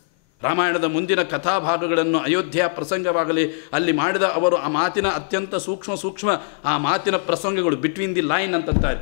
ರಾಮಾಯಣದ ಮುಂದಿನ ಕಥಾಭಾಗಗಳನ್ನು ಅಯೋಧ್ಯ ಪ್ರಸಂಗವಾಗಲಿ, ಅಲ್ಲಿ ಮಾಡಿದ ಅವರು ಆ ಮಾತಿನ ಅತ್ಯಂತ ಸೂಕ್ಷ್ಮ ಸೂಕ್ಷ್ಮ, ಆ ಮಾತಿನ ಪ್ರಸಂಗಗಳು ಬಿಟ್ವೀನ್ ದಿ ಲೈನ್ ಅಂತಂತಾರೆ.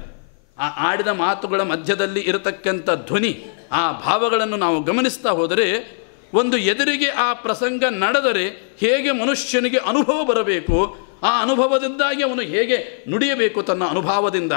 ಆ ಆಡಿದ ಮಾತುಗಳ ಮಧ್ಯದಲ್ಲಿ ಇರತಕ್ಕಂಥ ಧ್ವನಿ, ಆ ಭಾವಗಳನ್ನು ನಾವು ಗಮನಿಸ್ತಾ ಹೋದರೆ, ಒಂದು ಎದುರಿಗೆ ಆ ಪ್ರಸಂಗ ನಡೆದರೆ ಹೇಗೆ ಮನುಷ್ಯನಿಗೆ ಅನುಭವ ಬರಬೇಕು ಆ ಅನುಭವದಿಂದಾಗಿ ಅವನು ಹೇಗೆ ನುಡಿಯಬೇಕು ತನ್ನ ಅನುಭವದಿಂದ?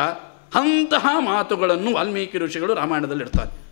ಅಂತಹ ಮಾತುಗಳನ್ನು ವಾಲ್ಮೀಕಿ ಋಷಿಗಳು ರಾಮಾಯಣದಲ್ಲಿ ಇಡ್ತಾರೆ.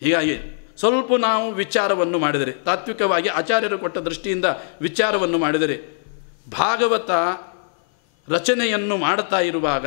ಹೀಗಾಗಿ ಸ್ವಲ್ಪ ನಾವು ವಿಚಾರವನ್ನು ಮಾಡಿದರೆ, ತಾತ್ವಿಕವಾಗಿ ಆಚಾರ್ಯರು ಕೊಟ್ಟ ದೃಷ್ಟಿಯಿಂದ ವಿಚಾರವನ್ನು ಮಾಡಿದರೆ, ಭಾಗವತ ರಚನೆಯನ್ನು ಮಾಡುತ್ತಾ ಇರುವಾಗ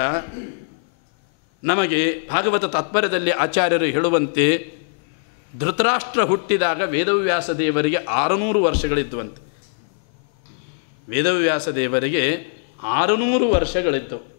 ನಮಗೆ ಭಾಗವತ ತಾತ್ಪರ್ಯದಲ್ಲಿ ಆಚಾರ್ಯರು ಹೇಳುವಂತೆ, ಧೃತರಾಷ್ಟ್ರ ಹುಟ್ಟಿದಾಗ ವೇದವ್ಯಾಸ ದೇವರಿಗೆ ಆರುನೂರು ವರ್ಷಗಳಿದ್ದುವಂತೆ. ವೇದವ್ಯಾಸ ದೇವರಿಗೆ ಆರುನೂರು ವರ್ಷಗಳಿತ್ತು.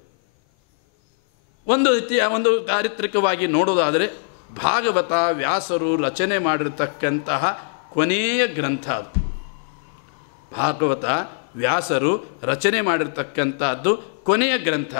ಒಂದು ರೀತಿಯ ಒಂದು ಚಾರಿತ್ರಿಕವಾಗಿ ನೋಡೋದಾದರೆ ಭಾಗವತ, ವ್ಯಾಸರು ರಚನೆ ಮಾಡಿರ್ತಕ್ಕಂತಹ ಕೊನೆಯ ಗ್ರಂಥ ಅದು. ಭಾಗವತ, ವ್ಯಾಸರು ರಚನೆ ಮಾಡಿರ್ತಕ್ಕಂಥದ್ದು ಕೊನೆಯ ಗ್ರಂಥ.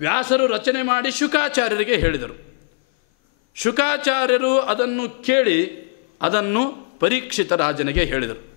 ವ್ಯಾಸರು ರಚನೆ ಮಾಡಿ ಶುಕಾಚಾರ್ಯರಿಗೆ ಹೇಳಿದರು. ಶುಕಾಚಾರ್ಯರು ಅದನ್ನು ಕೇಳಿ ಅದನ್ನು ಪರೀಕ್ಷಿತ ರಾಜನಿಗೆ ಹೇಳಿದರು.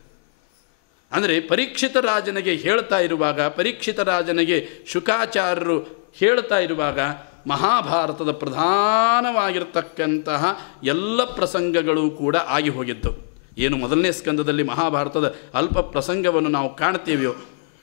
ಅಂದರೆ ಪರೀಕ್ಷಿತ ರಾಜನಿಗೆ ಹೇಳ್ತಾ ಇರುವಾಗ, ಪರೀಕ್ಷಿತ ರಾಜನಿಗೆ ಶುಕಾಚಾರ್ಯರು ಹೇಳ್ತಾ ಇರುವಾಗ ಮಹಾಭಾರತದ ಪ್ರಧಾನವಾಗಿರ್ತಕ್ಕಂತಹ ಎಲ್ಲ ಪ್ರಸಂಗಗಳು ಕೂಡ ಆಗಿ ಹೋಗಿದ್ದು. ಏನು ಮೊದಲನೇ ಸ್ಕಂದದಲ್ಲಿ ಮಹಾಭಾರತದ ಅಲ್ಪ ಪ್ರಸಂಗವನ್ನು ನಾವು ಕಾಣ್ತೀವಿಯೋ,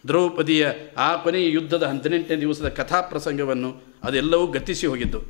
ದ್ರೌಪದಿಯ ಆ ಕೊನೆಯ ಯುದ್ಧದ ಹದಿನೆಂಟನೇ ದಿವಸದ ಕಥಾ ಪ್ರಸಂಗವನ್ನು ಅದೆಲ್ಲವೂ ಗತಿಸಿ ಹೋಗಿದ್ದು.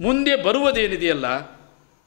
ಮುಂದೆ ಬರುವುದೇನಿದೆಯಲ್ಲ,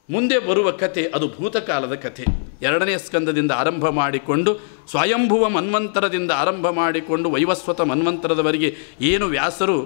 ಮುಂದೆ ಬರುವ ಕಥೆ ಅದು ಭೂತಕಾಲದ ಕಥೆ. ಎರಡನೇ ಸ್ಕಂದದಿಂದ ಆರಂಭ ಮಾಡಿಕೊಂಡು ಸ್ವಯಂಭುವ ಮನ್ವಂತರದಿಂದ ಆರಂಭ ಮಾಡಿಕೊಂಡು ವೈವಸ್ವತ ಮನ್ವಂತರದವರೆಗೆ ಏನು ವ್ಯಾಸರು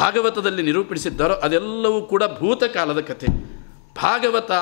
ಭಾಗವತದಲ್ಲಿ ನಿರೂಪಿಸಿದ್ದಾರೋ ಅದೆಲ್ಲವೂ ಕೂಡ ಭೂತಕಾಲದ ಕಥೆ. ಭಾಗವತ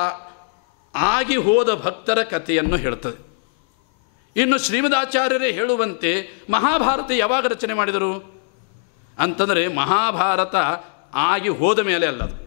ಆಗಿ ಹೋದ ಭಕ್ತರ ಕಥೆಯನ್ನು ಹೇಳ್ತದೆ. ಇನ್ನು ಶ್ರೀಮದಾಚಾರ್ಯರೇ ಹೇಳುವಂತೆ ಮಹಾಭಾರತ ಯಾವಾಗ ರಚನೆ ಮಾಡಿದರು? ಅಂತಂದರೆ ಮಹಾಭಾರತ ಆಗಿ ಹೋದ ಮೇಲೆ ಅಲ್ಲ ಅದು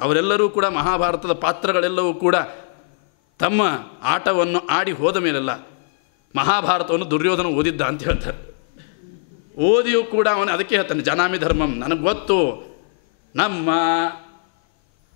ಅವರೆಲ್ಲರೂ ಕೂಡ ಮಹಾಭಾರತದ ಪಾತ್ರಗಳೆಲ್ಲವೂ ಕೂಡ ತಮ್ಮ ಆಟವನ್ನು ಆಡಿ ಹೋದ ಮೇಲೆಲ್ಲ ಮಹಾಭಾರತವನ್ನು ದುರ್ಯೋಧನ ಓದಿದ್ದ ಅಂತ ಹೇಳ್ತಾರೆ. ಓದಿಯೂ ಕೂಡ ಅವನು ಅದಕ್ಕೆ ಹೇಳ್ತಾನೆ, ಜನಾಮಿ ಧರ್ಮಂ, ನನಗೆ ಗೊತ್ತು. ನಮ್ಮ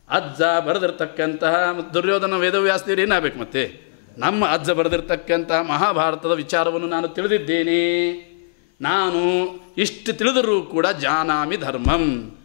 ಅಜ್ಜ ಬರೆದಿರ್ತಕ್ಕಂತಹ ದುರ್ಯೋಧನ ವೇದವ್ಯಾಸದೇವರು ಏನಾಗಬೇಕು ಮತ್ತೆ? ನಮ್ಮ ಅಜ್ಜ ಬರೆದಿರ್ತಕ್ಕಂತಹ ಮಹಾಭಾರತದ ವಿಚಾರವನ್ನು ನಾನು ತಿಳಿದಿದ್ದೇನೆ. ನಾನು ಇಷ್ಟು ತಿಳಿದರೂ ಕೂಡ ಜಾನಾಮಿ ಧರ್ಮಂ.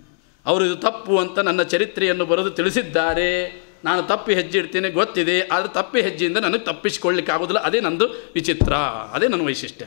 ಅವರು ಇದು ತಪ್ಪು ಅಂತ ನನ್ನ ಚರಿತ್ರೆಯನ್ನು ಬರೆದು ತಿಳಿಸಿದ್ದಾರೆ. ನಾನು ತಪ್ಪಿ ಹೆಜ್ಜೆ ಇಡ್ತೀನಿ, ಗೊತ್ತಿದೆ, ಆದರೆ ತಪ್ಪಿ ಹೆಜ್ಜೆಯಿಂದ ನನಗೆ ತಪ್ಪಿಸಿಕೊಳ್ಳಿಕ್ಕೆ ಆಗೋದಿಲ್ಲ. ಅದೇ ನಂದು ವಿಚಿತ್ರ, ಅದೇ ನನ್ನ ವೈಶಿಷ್ಟ್ಯ.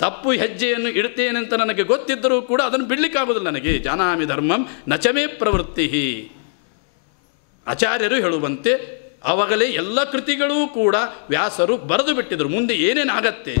ತಪ್ಪು ಹೆಜ್ಜೆಯನ್ನು ಇಡ್ತೇನೆ ಅಂತ ನನಗೆ ಗೊತ್ತಿದ್ದರೂ ಕೂಡ ಅದನ್ನು ಬಿಡಲಿಕ್ಕಾಗೋದಿಲ್ಲ ನನಗೆ. ಜಾನಾಮಿ ಧರ್ಮಂ ನಚಮೇ ಪ್ರವೃತ್ತಿ. ಆಚಾರ್ಯರು ಹೇಳುವಂತೆ ಅವಾಗಲೇ ಎಲ್ಲ ಕೃತಿಗಳೂ ಕೂಡ ವ್ಯಾಸರು ಬರೆದು ಬಿಟ್ಟಿದ್ದರು ಮುಂದೆ ಏನೇನಾಗತ್ತೆ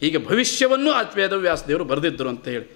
ಹೀಗೆ ಭವಿಷ್ಯವನ್ನು ಆತ್ಮೇದ ವ್ಯಾಸದೇವರು ಬರೆದಿದ್ದರು ಅಂತ ಹೇಳಿ.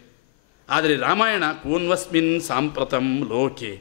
ಆದರೆ ರಾಮಾಯಣ, ಕೂನ್ವಸ್ಮಿನ್ ಸಾಂಪ್ರತಂ ಲೋಕೆ.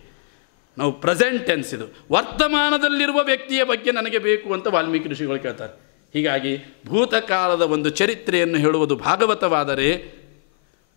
ನಾವು ಪ್ರೆಸೆಂಟ್ ಟೆನ್ಸ್ ಇದು ವರ್ತಮಾನದಲ್ಲಿರುವ ವ್ಯಕ್ತಿಯ ಬಗ್ಗೆ ನನಗೆ ಬೇಕು ಅಂತ ವಾಲ್ಮೀಕಿ ಋಷಿಗಳು ಕೇಳ್ತಾರೆ. ಹೀಗಾಗಿ ಭೂತಕಾಲದ ಒಂದು ಚರಿತ್ರೆಯನ್ನು ಹೇಳುವುದು ಭಾಗವತವಾದರೆ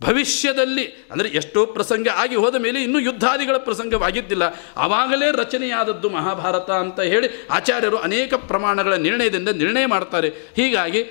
ಭವಿಷ್ಯದಲ್ಲಿ ಅಂದರೆ ಎಷ್ಟೋ ಪ್ರಸಂಗ ಆಗಿ ಹೋದ ಮೇಲೆ ಇನ್ನೂ ಯುದ್ಧಾದಿಗಳ ಪ್ರಸಂಗವಾಗಿದ್ದಿಲ್ಲ. ಆವಾಗಲೇ ರಚನೆಯಾದದ್ದು ಮಹಾಭಾರತ ಅಂತ ಹೇಳಿ ಆಚಾರ್ಯರು ಅನೇಕ ಪ್ರಮಾಣಗಳ ನಿರ್ಣಯದಿಂದ ನಿರ್ಣಯ ಮಾಡ್ತಾರೆ. ಹೀಗಾಗಿ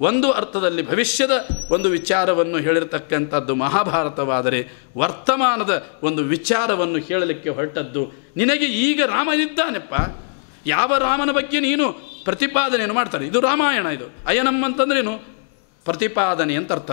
ಒಂದು ಅರ್ಥದಲ್ಲಿ ಭವಿಷ್ಯದ ಒಂದು ವಿಚಾರವನ್ನು ಹೇಳಿರತಕ್ಕಂಥದ್ದು ಮಹಾಭಾರತವಾದರೆ ವರ್ತಮಾನದ ಒಂದು ವಿಚಾರವನ್ನು ಹೇಳಲಿಕ್ಕೆ ಹೊರಟದ್ದು. ನಿನಗೆ ಈಗ ರಾಮನಿದ್ದಾನೆಪ್ಪ ಯಾವ ರಾಮನ ಬಗ್ಗೆ ನೀನು ಪ್ರತಿಪಾದನೆಯನ್ನು ಮಾಡ್ತಾರೆ? ಇದು ರಾಮಾಯಣ ಇದು. ಅಯನಂ ಅಂತಂದ್ರೇನು? ಪ್ರತಿಪಾದನೆ ಅಂತ ಅರ್ಥ.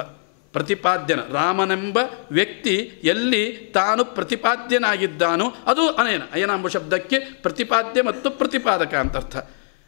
ಪ್ರತಿಪಾದ್ಯನ. ರಾಮನೆಂಬ ವ್ಯಕ್ತಿ ಎಲ್ಲಿ ತಾನು ಪ್ರತಿಪಾದ್ಯನಾಗಿದ್ದಾನೋ ಅದು ಅನಯನ ಅಯನ. ಎಂಬ ಶಬ್ದಕ್ಕೆ ಪ್ರತಿಪಾದ್ಯ ಮತ್ತು ಪ್ರತಿಪಾದಕ ಅಂತ ಅರ್ಥ.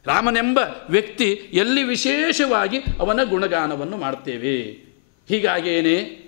ರಾಮನೆಂಬ ವ್ಯಕ್ತಿ ಎಲ್ಲಿ ವಿಶೇಷವಾಗಿ ಅವನ ಗುಣಗಾನವನ್ನು ಮಾಡ್ತೇವೆ? ಹೀಗಾಗೇನೆ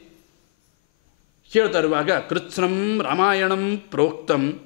ಇರುವಾಗ ಕೃತ್ಸ್ನಂ ರಾಮಾಯಣಂ ಪ್ರೋಕ್ತಂ,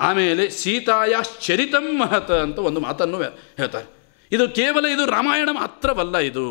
ಆಮೇಲೆ ಸೀತಾಯಾಶ್ಚರಿತಂ ಮಹತ ಅಂತ ಒಂದು ಮಾತನ್ನು ಹೇಳ್ತಾರೆ. ಇದು ಕೇವಲ ಇದು ರಾಮಾಯಣ ಮಾತ್ರವಲ್ಲ ಇದು.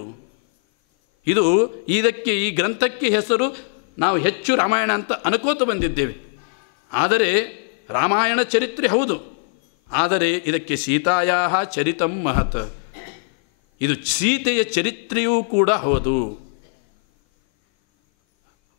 ಇದು ಇದಕ್ಕೆ ಈ ಗ್ರಂಥಕ್ಕೆ ಹೆಸರು ನಾವು ಹೆಚ್ಚು ರಾಮಾಯಣ ಅಂತ ಅನುಕೋತ ಬಂದಿದ್ದೇವೆ. ಆದರೆ ರಾಮಾಯಣ ಚರಿತ್ರೆ ಹೌದು. ಆದರೆ ಇದಕ್ಕೆ ಸೀತಾಯಾ ಚರಿತಂ ಮಹತ್. ಇದು ಸೀತೆಯ ಚರಿತ್ರೆಯೂ ಕೂಡ ಹೌದು.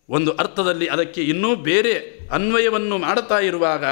ಒಂದು ಅರ್ಥದಲ್ಲಿ ಅದಕ್ಕೆ ಇನ್ನೂ ಬೇರೆ ಅನ್ವಯವನ್ನು ಮಾಡುತ್ತಾ ಇರುವಾಗ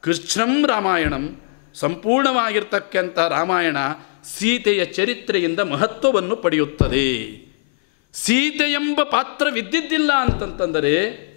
ಕೃಷ್ಣಂ ರಾಮಾಯಣಂ ಸಂಪೂರ್ಣವಾಗಿರ್ತಕ್ಕಂಥ ರಾಮಾಯಣ ಸೀತೆಯ ಚರಿತ್ರೆಯಿಂದ ಮಹತ್ವವನ್ನು ಪಡೆಯುತ್ತದೆ. ಸೀತೆ ಎಂಬ ಪಾತ್ರವಿದ್ದಿದ್ದಿಲ್ಲ ಅಂತಂತಂದರೆ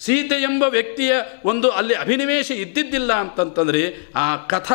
ಸೀತೆ ಎಂಬ ವ್ಯಕ್ತಿಯ ಒಂದು ಅಲ್ಲಿ ಅಭಿನಿವೇಶ ಇದ್ದಿದ್ದಿಲ್ಲ ಅಂತಂತಂದರೆ ಆ ಕಥ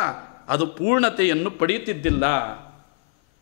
ಅದು ಪೂರ್ಣತೆಯನ್ನು ಪಡೆಯುತ್ತಿದ್ದಿಲ್ಲ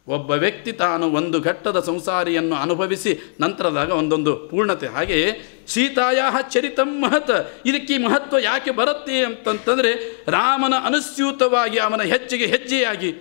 ಒಬ್ಬ ವ್ಯಕ್ತಿ ತಾನು ಒಂದು ಘಟ್ಟದ ಸಂಸಾರಿಯನ್ನು ಅನುಭವಿಸಿ ನಂತರದಾಗ ಒಂದೊಂದು ಪೂರ್ಣತೆ. ಹಾಗೆ ಸೀತಾಯ ಚರಿತಂ ಮಹತ್, ಇದಕ್ಕೆ ಮಹತ್ವ ಯಾಕೆ ಬರುತ್ತೆ ಅಂತಂತಂದರೆ ರಾಮನ ಅನುಸ್ಯೂತವಾಗಿ ಅವನ ಹೆಜ್ಜೆಗೆ ಹೆಜ್ಜೆಯಾಗಿ,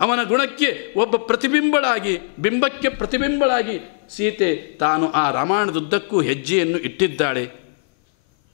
ಅವನ ಗುಣಕ್ಕೆ ಒಬ್ಬ ಪ್ರತಿಬಿಂಬಳಾಗಿ, ಬಿಂಬಕ್ಕೆ ಪ್ರತಿಬಿಂಬಳಾಗಿ ಸೀತೆ ತಾನು ಆ ರಾಮಾಯಣದುದ್ದಕ್ಕೂ ಹೆಜ್ಜೆಯನ್ನು ಇಟ್ಟಿದ್ದಾಳೆ.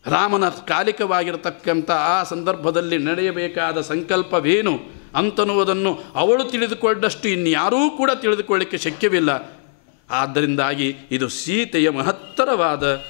ರಾಮನ ಕಾಲಿಕವಾಗಿರತಕ್ಕಂಥ ಆ ಸಂದರ್ಭದಲ್ಲಿ ನಡೆಯಬೇಕಾದ ಸಂಕಲ್ಪವೇನು ಅಂತನ್ನುವುದನ್ನು ಅವಳು ತಿಳಿದುಕೊಂಡಷ್ಟು ಇನ್ಯಾರೂ ಕೂಡ ತಿಳಿದುಕೊಳ್ಳಿಕ್ಕೆ ಶಕ್ಯವಿಲ್ಲ. ಆದ್ದರಿಂದಾಗಿ ಇದು ಸೀತೆಯ ಮಹತ್ತರವಾದ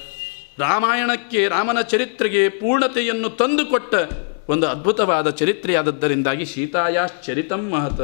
ರಾಮಾಯಣಕ್ಕೆ, ರಾಮನ ಚರಿತ್ರೆಗೆ ಪೂರ್ಣತೆಯನ್ನು ತಂದುಕೊಟ್ಟ ಒಂದು ಅದ್ಭುತವಾದ ಚರಿತ್ರೆಯಾದದ್ದರಿಂದಾಗಿ ಸೀತಾಯಾಶ್ಚರಿತಂ ಮಹತ.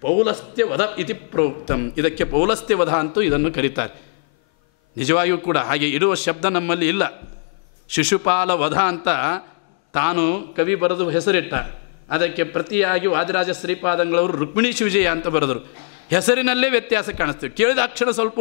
ಪೌಲಸ್ತ್ಯವಧ ಇತಿ ಪ್ರೋಕ್ತಂ. ಇದಕ್ಕೆ ಪೌಲಸ್ತ್ಯವಧ ಅಂತೂ ಇದನ್ನು ಕರೀತಾರೆ. ನಿಜವಾಗಿಯೂ ಕೂಡ ಹಾಗೆ ಇರುವ ಶಬ್ದ ನಮ್ಮಲ್ಲಿ ಇಲ್ಲ. ಶಿಶುಪಾಲ ವಧ ಅಂತ ತಾನು ಕವಿ ಬರೆದು ಹೆಸರಿಟ್ಟ. ಅದಕ್ಕೆ ಪ್ರತಿಯಾಗಿ ವಾದಿರಾಜ ಶ್ರೀಪಾದಂಗಳವರು ರುಕ್ಮಿಣಿ ವಿಜಯ ಅಂತ ಬರೆದರು. ಹೆಸರಿನಲ್ಲೇ ವ್ಯತ್ಯಾಸ ಕಾಣಿಸ್ತೀವಿ ಕೇಳಿದ ಅಕ್ಷರ ಸ್ವಲ್ಪ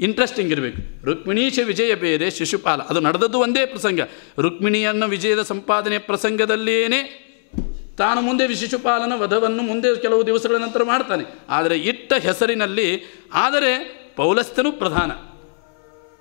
ಇಂಟ್ರೆಸ್ಟಿಂಗ್ ಇರಬೇಕು. ರುಕ್ಮಿಣೀಶ ವಿಜಯ ಬೇರೆ, ಶಿಶುಪಾಲ. ಅದು ನಡೆದದ್ದು ಒಂದೇ ಪ್ರಸಂಗ. ರುಕ್ಮಿಣಿಯನ್ನು ವಿಜಯದ ಸಂಪಾದನೆ ಪ್ರಸಂಗದಲ್ಲೇನೆ ತಾನು ಮುಂದೆ ಶಿಶುಪಾಲನ ವಧವನ್ನು ಮುಂದೆ ಕೆಲವು ದಿವಸಗಳ ನಂತರ ಮಾಡ್ತಾನೆ. ಆದರೆ ಇಟ್ಟ ಹೆಸರಿನಲ್ಲಿ, ಆದರೆ ಪೌಲಸ್ತ್ಯನೂ ಪ್ರಧಾನ.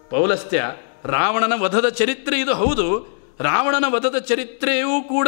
ಪೌಲಸ್ತ್ಯ ರಾವಣನ ವಧದ ಚರಿತ್ರೆ ಇದು ಹೌದು. ರಾವಣನ ವಧದ ಚರಿತ್ರೆಯೂ ಕೂಡ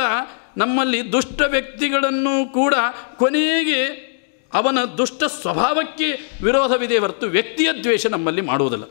ನಮ್ಮಲ್ಲಿ ದುಷ್ಟ ವ್ಯಕ್ತಿಗಳನ್ನು ಕೂಡ ಕೊನೆಗೆ ಅವನ ದುಷ್ಟ ಸ್ವಭಾವಕ್ಕೆ ವಿರೋಧವಿದೆ ಹೊರತು ವ್ಯಕ್ತಿಯ ದ್ವೇಷ ನಮ್ಮಲ್ಲಿ ಮಾಡುವುದಿಲ್ಲ.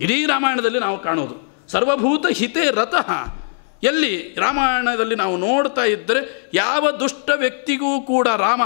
ಇಡೀ ರಾಮಾಯಣದಲ್ಲಿ ನಾವು ಕಾಣೋದು ಸರ್ವಭೂತ ಹಿತೇ ರಥಃ ಎಲ್ಲಿ ರಾಮಾಯಣದಲ್ಲಿ ನಾವು ನೋಡ್ತಾ ಇದ್ದರೆ ಯಾವ ದುಷ್ಟ ವ್ಯಕ್ತಿಗೂ ಕೂಡ ರಾಮ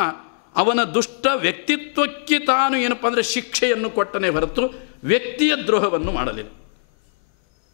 ಅವನ ದುಷ್ಟ ವ್ಯಕ್ತಿತ್ವಕ್ಕೆ ತಾನು ಏನಪ್ಪ ಅಂದರೆ ಶಿಕ್ಷೆಯನ್ನು ಕೊಟ್ಟನೆ ಹೊರತು ವ್ಯಕ್ತಿಯ ದ್ರೋಹವನ್ನು ಮಾಡಲಿಲ್ಲ.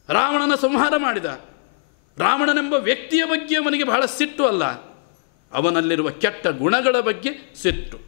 ರಾವಣನ ಸಂಹಾರ ಮಾಡಿದ. ರಾವಣನೆಂಬ ವ್ಯಕ್ತಿಯ ಬಗ್ಗೆ ಅವನಿಗೆ ಬಹಳ ಸಿಟ್ಟು ಅಲ್ಲ. ಅವನಲ್ಲಿರುವ ಕೆಟ್ಟ ಗುಣಗಳ ಬಗ್ಗೆ ಸಿಟ್ಟು.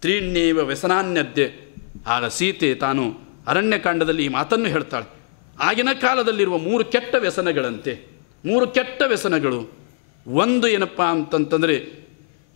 ತ್ರೀಣ್ಯೇವ ವ್ಯಸನಾನ್ಯದ್ದೆ. ಆಗ ಸೀತೆ ತಾನು ಅರಣ್ಯಕಾಂಡದಲ್ಲಿ ಈ ಮಾತನ್ನು ಹೇಳ್ತಾಳೆ. ಆಗಿನ ಕಾಲದಲ್ಲಿರುವ ಮೂರು ಕೆಟ್ಟ ವ್ಯಸನಗಳಂತೆ. ಮೂರು ಕೆಟ್ಟ ವ್ಯಸನಗಳು. ಒಂದು ಏನಪ್ಪ ಅಂತಂತಂದರೆ,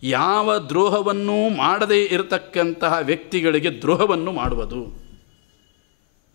ಯಾವ ದ್ರೋಹವನ್ನೂ ಮಾಡದೇ ಇರತಕ್ಕಂತಹ ವ್ಯಕ್ತಿಗಳಿಗೆ ದ್ರೋಹವನ್ನು ಮಾಡುವುದು.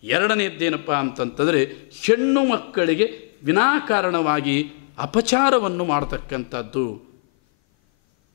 ಎರಡನೇದ್ದೇನಪ್ಪ ಅಂತಂತಂದರೆ ಹೆಣ್ಣು ಮಕ್ಕಳಿಗೆ ವಿನಾಕಾರಣವಾಗಿ ಅಪಚಾರವನ್ನು ಮಾಡತಕ್ಕಂಥದ್ದು.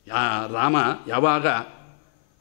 ಯಾ, ರಾಮ ಯಾವಾಗ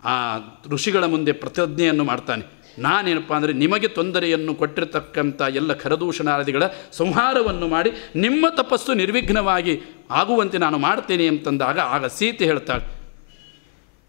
ಆ ಋಷಿಗಳ ಮುಂದೆ ಪ್ರತಿಜ್ಞೆಯನ್ನು ಮಾಡ್ತಾನೆ. ನಾನೇನಪ್ಪ ಅಂದರೆ ನಿಮಗೆ ತೊಂದರೆಯನ್ನು ಕೊಟ್ಟಿರತಕ್ಕಂಥ ಎಲ್ಲ ಖರದೂಷಣಾದಿಗಳ ಸಂಹಾರವನ್ನು ಮಾಡಿ ನಿಮ್ಮ ತಪಸ್ಸು ನಿರ್ವಿಘ್ನವಾಗಿ ಆಗುವಂತೆ ನಾನು ಮಾಡ್ತೇನೆ ಅಂತಂದಾಗ ಆಗ ಸೀತೆ ಹೇಳ್ತಾಳೆ.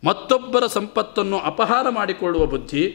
ಮತ್ತೊಬ್ಬರ ಸಂಪತ್ತನ್ನು ಅಪಹಾರ ಮಾಡಿಕೊಳ್ಳುವ ಬುದ್ಧಿ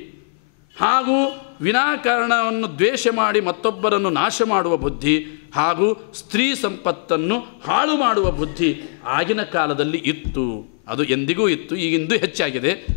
ಹಾಗೂ ವಿನಾಕಾರಣವನ್ನು ದ್ವೇಷ ಮಾಡಿ ಮತ್ತೊಬ್ಬರನ್ನು ನಾಶ ಮಾಡುವ ಬುದ್ಧಿ ಹಾಗೂ ಸ್ತ್ರೀ ಸಂಪತ್ತನ್ನು ಹಾಳು ಮಾಡುವ ಬುದ್ಧಿ ಆಗಿನ ಕಾಲದಲ್ಲಿ ಇತ್ತು. ಅದು ಎಂದಿಗೂ ಇತ್ತು, ಈಗಿಂದು ಹೆಚ್ಚಾಗಿದೆ.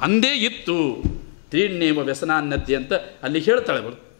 ಅಂದೇ ಇತ್ತು. ತೀರ್ಣೇವ ವ್ಯಸನಾನ್ನದ್ದೆ ಅಂತ ಅಲ್ಲಿ ಹೇಳ್ತಾಳೆ ಅವರು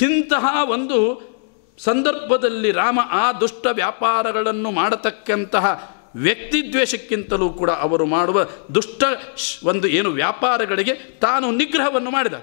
ಇಂತಹ ಒಂದು ಸಂದರ್ಭದಲ್ಲಿ ರಾಮ ಆ ದುಷ್ಟ ವ್ಯಾಪಾರಗಳನ್ನು ಮಾಡತಕ್ಕಂತಹ ವ್ಯಕ್ತಿ ದ್ವೇಷಕ್ಕಿಂತಲೂ ಕೂಡ ಅವರು ಮಾಡುವ ದುಷ್ಟ ಒಂದು ಏನು ವ್ಯಾಪಾರಗಳಿಗೆ ತಾನು ನಿಗ್ರಹವನ್ನು ಮಾಡಿದ.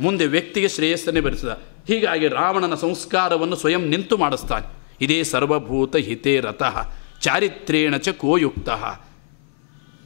ಮುಂದೆ ವ್ಯಕ್ತಿಗೆ ಶ್ರೇಯಸ್ಸನ್ನೇ ಬರೆಸಿದ ಹೀಗಾಗಿ ರಾವಣನ ಸಂಸ್ಕಾರವನ್ನು ಸ್ವಯಂ ನಿಂತು ಮಾಡಿಸ್ತಾನೆ. ಇದೇ ಸರ್ವಭೂತ ಹಿತೇ ರಥಃ, ಚಾರಿತ್ರೇಣ ಚ ಕೋಯುಕ್ತ.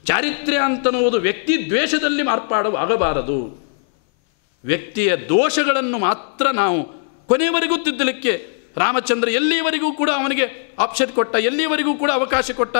ಚಾರಿತ್ರ್ಯ ಅಂತನ್ನುವುದು ವ್ಯಕ್ತಿ ದ್ವೇಷದಲ್ಲಿ ಮಾರ್ಪಾಡವಾಗಬಾರದು ವ್ಯಕ್ತಿಯ ದೋಷಗಳನ್ನು ಮಾತ್ರ ನಾವು ಕೊನೆಯವರೆಗೂ ತಿದ್ದಲಿಕ್ಕೆ ರಾಮಚಂದ್ರ ಎಲ್ಲಿಯವರೆಗೂ ಕೂಡ ಅವನಿಗೆ ಆಪ್ಷನ್ ಕೊಟ್ಟ ಎಲ್ಲಿಯವರೆಗೂ ಕೂಡ ಅವಕಾಶ ಕೊಟ್ಟ?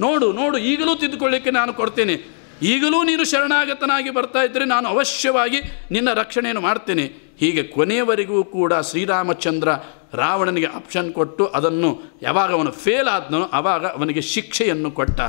ನೋಡು ನೋಡು, ಈಗಲೂ ತಿದ್ದುಕೊಳ್ಳಿಕ್ಕೆ ನಾನು ಕೊಡ್ತೇನೆ. ಈಗಲೂ ನೀನು ಶರಣಾಗತನಾಗಿ ಬರ್ತಾ ಇದ್ದರೆ ನಾನು ಅವಶ್ಯವಾಗಿ ನಿನ್ನ ರಕ್ಷಣೆಯನ್ನು ಮಾಡ್ತೇನೆ. ಹೀಗೆ ಕೊನೆಯವರೆಗೂ ಕೂಡ ಶ್ರೀರಾಮಚಂದ್ರ ರಾವಣನಿಗೆ ಆಪ್ಷನ್ ಕೊಟ್ಟು ಅದನ್ನು ಯಾವಾಗ ಅವನು ಫೇಲ್ ಆದನೋ ಆವಾಗ ಅವನಿಗೆ ಶಿಕ್ಷೆಯನ್ನು ಕೊಟ್ಟ.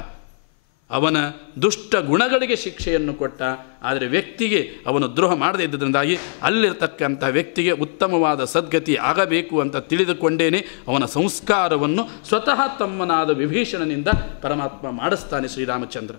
ಅವನ ದುಷ್ಟ ಗುಣಗಳಿಗೆ ಶಿಕ್ಷೆಯನ್ನು ಕೊಟ್ಟ. ಆದರೆ ವ್ಯಕ್ತಿಗೆ ಅವನು ದ್ರೋಹ ಮಾಡದೇ ಇದ್ದದರಿಂದಾಗಿ ಅಲ್ಲಿರ್ತಕ್ಕಂಥ ವ್ಯಕ್ತಿಗೆ ಉತ್ತಮವಾದ ಸದ್ಗತಿ ಆಗಬೇಕು ಅಂತ ತಿಳಿದುಕೊಂಡೇನೆ ಅವನ ಸಂಸ್ಕಾರವನ್ನು ಸ್ವತಃ ತಮ್ಮನಾದ ವಿಭೀಷಣನಿಂದ ಪರಮಾತ್ಮ ಮಾಡಿಸ್ತಾನೆ ಶ್ರೀರಾಮಚಂದ್ರ.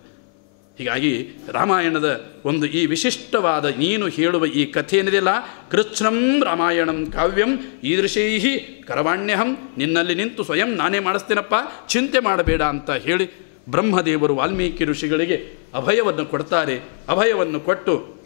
ಹೀಗಾಗಿ ರಾಮಾಯಣದ ಒಂದು ಈ ವಿಶಿಷ್ಟವಾದ ನೀನು ಹೇಳುವ ಈ ಕಥೆ ಏನಿದೆಯಲ್ಲ? ಕೃಚ್ಛ್ರಂ ರಾಮಾಯಣಂ ಕಾವ್ಯಂ ಈದೃಶೈ ಕರವಾಣ್ಯಹಂ ನಿನ್ನಲ್ಲಿ ನಿಂತು ಸ್ವಯಂ ನಾನೇ ಮಾಡಿಸ್ತೇನಪ್ಪ, ಚಿಂತೆ ಮಾಡಬೇಡ ಅಂತ ಹೇಳಿ ಬ್ರಹ್ಮದೇವರು ವಾಲ್ಮೀಕಿ ಋಷಿಗಳಿಗೆ ಅಭಯವನ್ನು ಕೊಡ್ತಾರೆ. ಅಭಯವನ್ನು ಕೊಟ್ಟು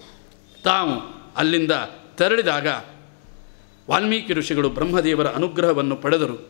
ತಾವು ಅಲ್ಲಿಂದ ತೆರಳಿದಾಗ ವಾಲ್ಮೀಕಿ ಋಷಿಗಳು ಬ್ರಹ್ಮದೇವರ ಅನುಗ್ರಹವನ್ನು ಪಡೆದರು.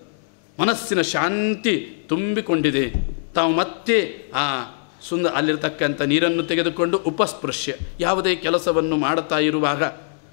ಮನಸ್ಸಿನ ಶಾಂತಿ ತುಂಬಿಕೊಂಡಿದೆ. ತಾವು ಮತ್ತೆ ಆ ಸುಂದ ಅಲ್ಲಿರ್ತಕ್ಕಂಥ ನೀರನ್ನು ತೆಗೆದುಕೊಂಡು ಉಪಸ್ಪೃಶ್ಯ. ಯಾವುದೇ ಕೆಲಸವನ್ನು ಮಾಡುತ್ತಾ ಇರುವಾಗ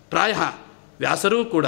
ಪ್ರಾಯ ವ್ಯಾಸರೂ ಕೂಡ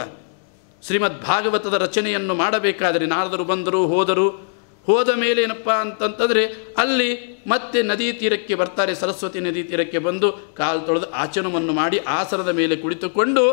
ಶ್ರೀಮದ್ ಭಾಗವತದ ರಚನೆಯನ್ನು ಮಾಡಬೇಕಾದರೆ ನಾರದರು ಬಂದರು ಹೋದರು. ಹೋದ ಮೇಲೆ ಏನಪ್ಪ ಅಂತಂತಂದರೆ ಅಲ್ಲಿ ಮತ್ತೆ ನದಿ ತೀರಕ್ಕೆ ಬರ್ತಾರೆ, ಸರಸ್ವತಿ ನದಿ ತೀರಕ್ಕೆ ಬಂದು ಕಾಲು ತೊಳೆದು ಆಚರಣವನ್ನು ಮಾಡಿ ಆಸರದ ಮೇಲೆ ಕುಳಿತುಕೊಂಡು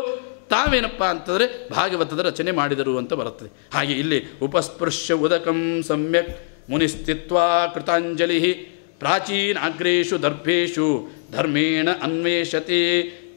ತಾವೇನಪ್ಪ ಅಂತಂದರೆ ಭಾಗವತದ ರಚನೆ ಮಾಡಿದರು ಅಂತ ಬರುತ್ತದೆ. ಹಾಗೆ ಇಲ್ಲಿ ಉಪಸ್ಪೃಶ್ಯ ಉದಕಂ ಸಮ್ಯಕ್ ಮುನಿಸ್ಥಿತ್ವ ಕೃತಾಂಜಲಿ. ಪ್ರಾಚೀನಾಗ್ರೇಷು ದರ್ಭೇಶು ಧರ್ಮೇಣ ಅನ್ವೇಷತೆ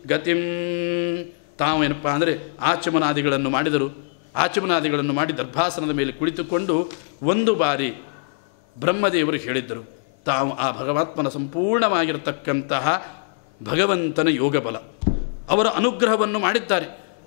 ಗತಿಂ. ತಾವೇನಪ್ಪ ಅಂದರೆ ಆಚಮನಾದಿಗಳನ್ನು ಮಾಡಿದರು. ಆಚಮನಾದಿಗಳನ್ನು ಮಾಡಿ ದರ್ಭಾಸನದ ಮೇಲೆ ಕುಳಿತುಕೊಂಡು ಒಂದು ಬಾರಿ ಬ್ರಹ್ಮದೇವರು ಹೇಳಿದ್ದರು, ತಾವು ಆ ಭಗವಾತ್ಮನ ಸಂಪೂರ್ಣವಾಗಿರತಕ್ಕಂತಹ ಭಗವಂತನ ಯೋಗ ಬಲ ಅವರ ಅನುಗ್ರಹವನ್ನು ಮಾಡಿದ್ದಾರೆ.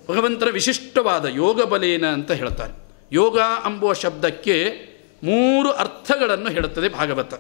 ಭಗವಂತನ ವಿಶಿಷ್ಟವಾದ ಯೋಗ ಬಲೇನ ಅಂತ ಹೇಳ್ತಾರೆ. ಯೋಗ ಅಂಬುವ ಶಬ್ದಕ್ಕೆ ಮೂರು ಅರ್ಥಗಳನ್ನು ಹೇಳುತ್ತದೆ ಭಾಗವತ.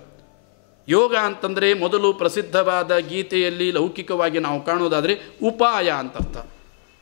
ಯೋಗ ಅಂತಂದರೆ ಮೊದಲು ಪ್ರಸಿದ್ಧವಾದ ಗೀತೆಯಲ್ಲಿ ಲೌಕಿಕವಾಗಿ ನಾವು ಕಾಣೋದಾದರೆ ಉಪಾಯ ಅಂತ ಅರ್ಥ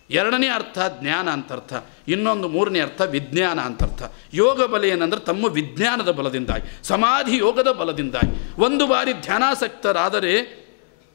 ಎರಡನೇ ಅರ್ಥ ಜ್ಞಾನ ಅಂತ ಅರ್ಥ ಇನ್ನೊಂದು ಮೂರನೇ ಅರ್ಥ ವಿಜ್ಞಾನ ಅಂತ ಅರ್ಥ ಯೋಗ ಬಲ ಏನಂದ್ರೆ ತಮ್ಮ ವಿಜ್ಞಾನದ ಬಲದಿಂದಾಗಿ, ಸಮಾಧಿ ಯೋಗದ ಬಲದಿಂದಾಗಿ. ಒಂದು ಬಾರಿ ಧ್ಯಾನಾಸಕ್ತರಾದರೆ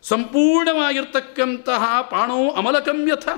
ಸಂಪೂರ್ಣವಾಗಿರ್ತಕ್ಕಂತಹ ಪಾಣೋ ಅಮಲಕಮ್ಯಥ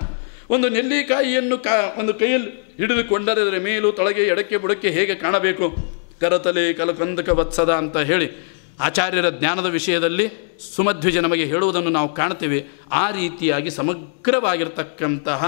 ಒಂದು ನೆಲ್ಲಿಕಾಯಿಯನ್ನು ಕಾ, ಒಂದು ಕೈಯಲ್ಲಿ ಹಿಡಿದುಕೊಂಡರೆ ಅದರ ಮೇಲು ತೊಳಗೆ ಎಡಕ್ಕೆ ಬುಡಕ್ಕೆ ಹೇಗೆ ಕಾಣಬೇಕು? ಕರತಲೆ ಕಲಕಂದಕ ವತ್ಸದ ಅಂತ ಹೇಳಿ ಆಚಾರ್ಯರ ಜ್ಞಾನದ ವಿಷಯದಲ್ಲಿ ಸುಮಧ್ವಿಜ ನಮಗೆ ಹೇಳುವುದನ್ನು ನಾವು ಕಾಣ್ತೇವೆ ಆ ರೀತಿಯಾಗಿ ಸಮಗ್ರವಾಗಿರ್ತಕ್ಕಂತಹ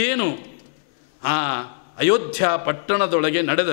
ಏನು ಆ ಅಯೋಧ್ಯ ಪಟ್ಟಣದೊಳಗೆ ನಡೆದ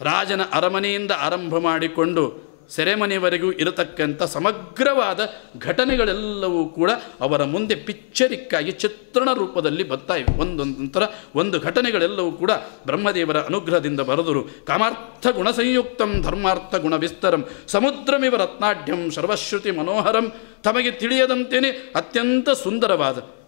ರಾಜನ ಅರಮನೆಯಿಂದ ಆರಂಭ ಮಾಡಿಕೊಂಡು ಸೆರೆಮನೆವರೆಗೂ ಇರತಕ್ಕಂಥ ಸಮಗ್ರವಾದ ಘಟನೆಗಳೆಲ್ಲವೂ ಕೂಡ ಅವರ ಮುಂದೆ ಪಿಚ್ಚರಿಕ್ಕಾಗಿ ಚಿತ್ರಣ ರೂಪದಲ್ಲಿ ಬರ್ತಾ ಇವೆ. ಒಂದೊಂದು ಒಂದು ಘಟನೆಗಳೆಲ್ಲವೂ ಕೂಡ ಬ್ರಹ್ಮದೇವರ ಅನುಗ್ರಹದಿಂದ ಬರೆದರು. ಕಾಮಾರ್ಥ ಗುಣ ಸಂಯುಕ್ತಂ, ಧರ್ಮಾರ್ಥ ಗುಣ ವಿಸ್ತರಂ, ಸಮುದ್ರಮಿವ ರತ್ನಾಢ್ಯಂ, ಸರ್ವಶ್ರುತಿ ಮನೋಹರಂ, ತಮಗೆ ತಿಳಿಯದಂತೆಯೇ ಅತ್ಯಂತ ಸುಂದರವಾದ,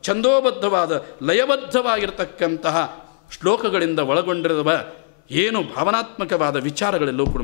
ಛಂದೋಬದ್ಧವಾದ, ಲಯಬದ್ಧವಾಗಿರತಕ್ಕಂತಹ ಶ್ಲೋಕಗಳಿಂದ ಒಳಗೊಂಡಿರುವ ಏನು ಭಾವನಾತ್ಮಕವಾದ ವಿಚಾರಗಳೆಲ್ಲವೂ ಕೂಡ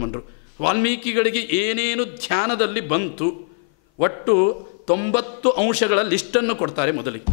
ವಾಲ್ಮೀಕಿಗಳಿಗೆ ಏನೇನು ಧ್ಯಾನದಲ್ಲಿ ಬಂತು, ಒಟ್ಟು ತೊಂಬತ್ತು ಅಂಶಗಳ ಲಿಸ್ಟನ್ನು ಕೊಡ್ತಾರೆ ಮೊದಲಿಗೆ.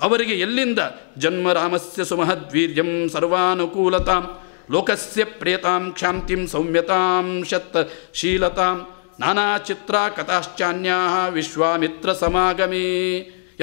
ಅವರಿಗೆ ಎಲ್ಲಿಂದ? ಜನ್ಮರಾಮಸ್ಯ ಸುಮಹದ್ವೀರ್ಯಂ ಸರ್ವಾನುಕೂಲತಾಂ, ಲೋಕಸ್ಯ ಪ್ರಿಯತಾಂ ಕ್ಷಾಂತಿಂ ಸೌಮ್ಯತಾಂ ಶತ್ ಶೀಲತಾಂ, ನಾನಾ ಚಿತ್ರ ಕಥಾಶ್ಚಾನ್ಯಾ ವಿಶ್ವಾಮಿತ್ರ ಸಮಾಗಮೇ.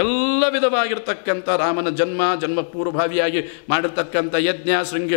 ಎಲ್ಲ ವಿಧವಾಗಿರ್ತಕ್ಕಂಥ ರಾಮನ ಜನ್ಮ ಜನ್ಮ ಪೂರ್ವಭಾವಿಯಾಗಿ ಮಾಡಿರ್ತಕ್ಕಂಥ ಯಜ್ಞ, ಶೃಂಗ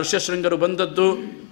ಋಷ್ಯಶೃಂಗರು ಬಂದದ್ದು.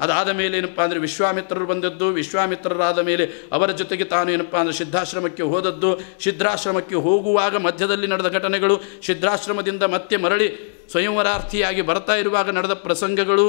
ಅದಾದ ಮೇಲೆ ಏನಪ್ಪ ಅಂದರೆ ವಿಶ್ವಾಮಿತ್ರರು ಬಂದದ್ದು. ವಿಶ್ವಾಮಿತ್ರರಾದ ಮೇಲೆ ಅವರ ಜೊತೆಗೆ ತಾನು ಏನಪ್ಪ ಅಂದರೆ ಸಿದ್ಧಾಶ್ರಮಕ್ಕೆ ಹೋದದ್ದು. ಸಿದ್ಧಾಶ್ರಮಕ್ಕೆ ಹೋಗುವಾಗ ಮಧ್ಯದಲ್ಲಿ ನಡೆದ ಘಟನೆಗಳು. ಸಿದ್ಧಾಶ್ರಮದಿಂದ ಮತ್ತೆ ಮರಳಿ ಸ್ವಯಂವರಾರ್ಥಿಯಾಗಿ ಬರ್ತಾ ಇರುವಾಗ ನಡೆದ ಪ್ರಸಂಗಗಳು.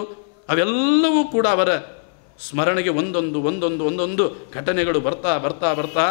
ಅವೆಲ್ಲವೂ ಕೂಡ ಅವರ ಸ್ಮರಣೆಗೆ ಒಂದೊಂದು ಒಂದೊಂದು ಒಂದೊಂದು ಘಟನೆಗಳು ಬರ್ತಾ ಬರ್ತಾ ಬರ್ತಾ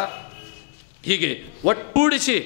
ಹೀಗೆ ಒಟ್ಟೂಡಿಸಿ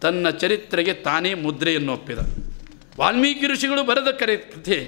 ತನ್ನ ಚರಿತ್ರೆಗೆ ತಾನೇ ಮುದ್ರೆಯನ್ನು ಒಪ್ಪಿದ. ವಾಲ್ಮೀಕಿ ಋಷಿಗಳು ಬರೆದ ಕರೆ, ಕಥೆ,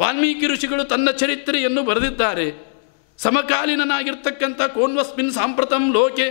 ವಾಲ್ಮೀಕಿ ಋಷಿಗಳು ತನ್ನ ಚರಿತ್ರೆಯನ್ನು ಬರೆದಿದ್ದಾರೆ. ಸಮಕಾಲೀನನಾಗಿರ್ತಕ್ಕಂಥ ಕೋನ್ವಸ್ಮಿನ್ ಸಾಂಪ್ರತಂ ಲೋಕೆ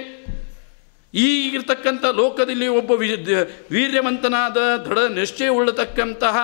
ಈಗಿರ್ತಕ್ಕಂಥ ಲೋಕದಲ್ಲಿ ಒಬ್ಬ ವೀರ್ಯವಂತನಾದ ದೃಢ ನಿಶ್ಚಯ ಉಳ್ಳತಕ್ಕಂತಹ,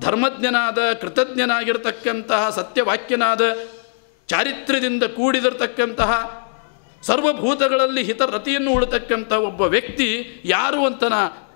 ಧರ್ಮಜ್ಞನಾದ, ಕೃತಜ್ಞನಾಗಿರ್ತಕ್ಕಂತಹ, ಸತ್ಯವಾಕ್ಯನಾದ, ಚಾರಿತ್ರ್ಯದಿಂದ ಕೂಡಿದಿರ್ತಕ್ಕಂತಹ ಸರ್ವಭೂತಗಳಲ್ಲಿ ಹಿತರತಿಯನ್ನು ಉಳತಕ್ಕಂಥ ಒಬ್ಬ ವ್ಯಕ್ತಿ ಯಾರು ಅಂತನ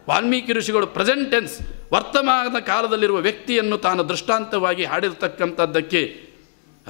ವಾಲ್ಮೀಕಿ ಋಷಿಗಳು ಪ್ರೆಸೆಂಟೆನ್ಸ್ ವರ್ತಮಾನ ಕಾಲದಲ್ಲಿರುವ ವ್ಯಕ್ತಿಯನ್ನು ತಾನು ದೃಷ್ಟಾಂತವಾಗಿ ಹಾಡಿರತಕ್ಕಂಥದ್ದಕ್ಕೆ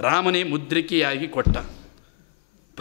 ರಾಮನೇ ಮುದ್ರಿಕೆಯಾಗಿ ಕೊಟ್ಟ.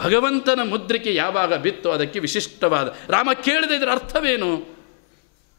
ಭಗವಂತನ ಮುದ್ರಿಕೆ ಯಾವಾಗ ಬಿತ್ತು ಅದಕ್ಕೆ ವಿಶಿಷ್ಟವಾದ, ರಾಮ ಕೇಳಿದ ಇದರ ಅರ್ಥವೇನು?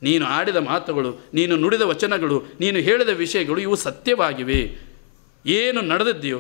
ನೀನು ಆಡಿದ ಮಾತುಗಳು, ನೀನು ನುಡಿದ ವಚನಗಳು, ನೀನು ಹೇಳಿದ ವಿಷಯಗಳು ಇವು ಸತ್ಯವಾಗಿವೆ. ಏನು ನಡೆದಿದೆಯೋ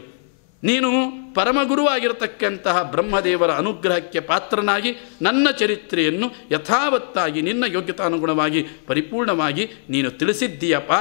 ನೀನು ಪರಮಗುರುವಾಗಿರತಕ್ಕಂತಹ ಬ್ರಹ್ಮದೇವರ ಅನುಗ್ರಹಕ್ಕೆ ಪಾತ್ರನಾಗಿ ನನ್ನ ಚರಿತ್ರೆಯನ್ನು ಯಥಾವತ್ತಾಗಿ, ನಿನ್ನ ಯೋಗ್ಯತಾನುಗುಣವಾಗಿ, ಪರಿಪೂರ್ಣವಾಗಿ ನೀನು ತಿಳಿಸಿದ್ದೀಯಪ್ಪ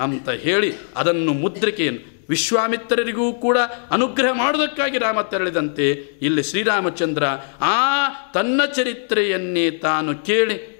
ಅಂತ ಹೇಳಿ ಅದನ್ನು ಮುದ್ರಿಕೆಯನ್ನು ವಿಶ್ವಾಮಿತ್ರರಿಗೂ ಕೂಡ ಅನುಗ್ರಹ ಮಾಡುವುದಕ್ಕಾಗಿ ರಾಮ ತೆರಳಿದಂತೆ ಇಲ್ಲಿ ಶ್ರೀರಾಮಚಂದ್ರ ಆ ತನ್ನ ಚರಿತ್ರೆಯನ್ನೇ ತಾನು ಕೇಳಿ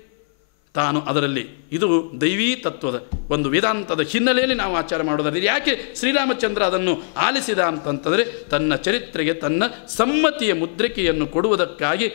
ತಾನು ಅದರಲ್ಲಿ. ಇದು ದೈವೀ ತತ್ವದ ಒಂದು ವೇದಾಂತದ ಹಿನ್ನೆಲೆಯಲ್ಲಿ ನಾವು ಆಚಾರ ಮಾಡೋದಾದ್ರೆ ಯಾಕೆ ಶ್ರೀರಾಮಚಂದ್ರ ಅದನ್ನು ಆಲಿಸಿದ ಅಂತಂತಂದರೆ ತನ್ನ ಚರಿತ್ರೆಗೆ ತನ್ನ ಸಮ್ಮತಿಯ ಮುದ್ರಿಕೆಯನ್ನು ಕೊಡುವುದಕ್ಕಾಗಿ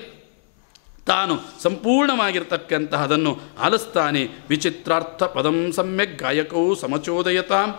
ತಾನು ಸಂಪೂರ್ಣವಾಗಿರ್ತಕ್ಕಂತಹ ಅದನ್ನು ಆಲಿಸ್ತಾನೆ. ವಿಚಿತ್ರಾರ್ಥ ಪದಂ ಸಮ್ಯಕ್ ಗಾಯಕವು ಸಮಚೋದಯತಾಂ.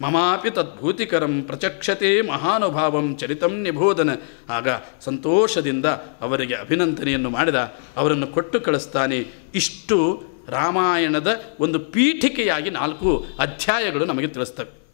ಮಮಾಪಿ ತದ್ಭೂತಿಕರಂ ಪ್ರಚಕ್ಷತೆ ಮಹಾನುಭಾವಂ ಚರಿತಂ ನಿಬೋಧನ ಆಗ ಸಂತೋಷದಿಂದ ಅವರಿಗೆ ಅಭಿನಂದನೆಯನ್ನು ಮಾಡಿದ, ಅವರನ್ನು ಕೊಟ್ಟು ಕಳಿಸ್ತಾನೆ. ಇಷ್ಟು ರಾಮಾಯಣದ ಒಂದು ಪೀಠಿಕೆಯಾಗಿ ನಾಲ್ಕು ಅಧ್ಯಾಯಗಳು ನಮಗೆ ತಿಳಿಸ್ತವೆ.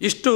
ಇಷ್ಟು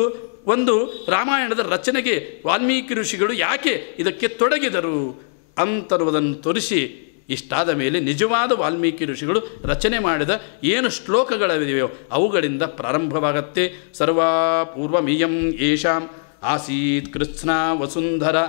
ಒಂದು ರಾಮಾಯಣದ ರಚನೆಗೆ ವಾಲ್ಮೀಕಿ ಋಷಿಗಳು ಯಾಕೆ ಇದಕ್ಕೆ ತೊಡಗಿದರು ಅಂತರುವುದನ್ನು ತೋರಿಸಿ ಇಷ್ಟಾದ ಮೇಲೆ ನಿಜವಾದ ವಾಲ್ಮೀಕಿ ಋಷಿಗಳು ರಚನೆ ಮಾಡಿದ ಏನು ಶ್ಲೋಕಗಳಿವೆಯೋ ಅವುಗಳಿಂದ ಪ್ರಾರಂಭವಾಗತ್ತೆ. ಸರ್ವಾ ಯೇಷಾಂ ಆಸೀತ್ ಕೃತ್ಸ್ನ ವಸುಂಧರ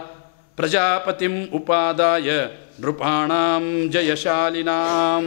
ಪ್ರಜಾಪತಿಂ ಉಪಾದಾಯ ನೃಪಾಣಾಂ ಜಯಶಾಲಿನಾಂ.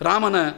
ರಾಮನ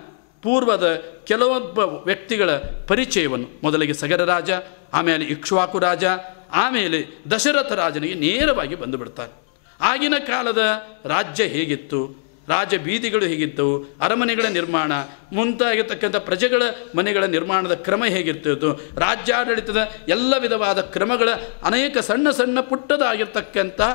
ಪೂರ್ವದ ಕೆಲವೊಬ್ಬ ವ್ಯಕ್ತಿಗಳ ಪರಿಚಯವನ್ನು ಮೊದಲಿಗೆ ಸಗರ ರಾಜ, ಆಮೇಲೆ ಇಕ್ಷ್ವಾಕು ರಾಜ, ಆಮೇಲೆ ದಶರಥ ರಾಜನಿಗೆ ನೇರವಾಗಿ ಬಂದು ಬಿಡ್ತಾರೆ ಆಗಿನ ಕಾಲದ ರಾಜ್ಯ ಹೇಗಿತ್ತು, ರಾಜ ಬೀದಿಗಳು ಹೇಗಿತ್ತು, ಅರಮನೆಗಳ ನಿರ್ಮಾಣ, ಮುಂತಾಗಿರ್ತಕ್ಕಂಥ ಪ್ರಜೆಗಳ ಮನೆಗಳ ನಿರ್ಮಾಣದ ಕ್ರಮ ಹೇಗಿರ್ತಿತ್ತು, ರಾಜ್ಯಾಡಳಿತದ ಎಲ್ಲ ವಿಧವಾದ ಕ್ರಮಗಳ ಅನೇಕ ಸಣ್ಣ ಸಣ್ಣ ಪುಟ್ಟದಾಗಿರ್ತಕ್ಕಂಥ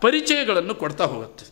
ಪರಿಚಯಗಳನ್ನು ಕೊಡ್ತಾ ಹೋಗುತ್ತೆ.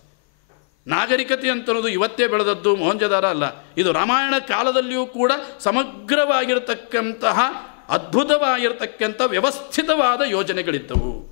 ನಾಗರಿಕತೆ ಅಂತನ್ನೋದು ಇವತ್ತೇ ಬೆಳೆದದ್ದು ಮೋಹಂಜದಾರ ಅಲ್ಲ, ಇದು ರಾಮಾಯಣ ಕಾಲದಲ್ಲಿಯೂ ಕೂಡ ಸಮಗ್ರವಾಗಿರತಕ್ಕಂತಹ ಅದ್ಭುತವಾಗಿರತಕ್ಕಂಥ ವ್ಯವಸ್ಥಿತವಾದ ಯೋಜನೆಗಳಿದ್ದವು.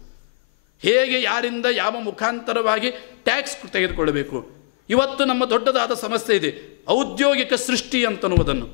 ಹೇಗೆ ಯಾರಿಂದ ಯಾವ ಮುಖಾಂತರವಾಗಿ ಟ್ಯಾಕ್ಸ್ ತೆಗೆದುಕೊಳ್ಳಬೇಕು? ಇವತ್ತು ನಮ್ಮ ದೊಡ್ಡದಾದ ಸಮಸ್ಯೆ ಇದೆ. ಔದ್ಯೋಗಿಕ ಸೃಷ್ಟಿ ಅಂತನ್ನುವುದನ್ನು.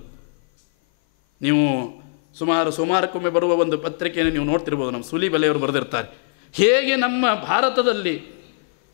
ನೀವು ಸುಮಾರು ಸುಮಾರಕ್ಕೊಮ್ಮೆ ಬರುವ ಒಂದು ಪತ್ರಿಕೆಯನ್ನು ನೀವು ನೋಡ್ತಿರ್ಬೋದು. ನಮ್ಮ ಸುಲಿ ಬಲೆಯವರು ಬರೆದಿರ್ತಾರೆ. ಹೇಗೆ ನಮ್ಮ ಭಾರತದಲ್ಲಿ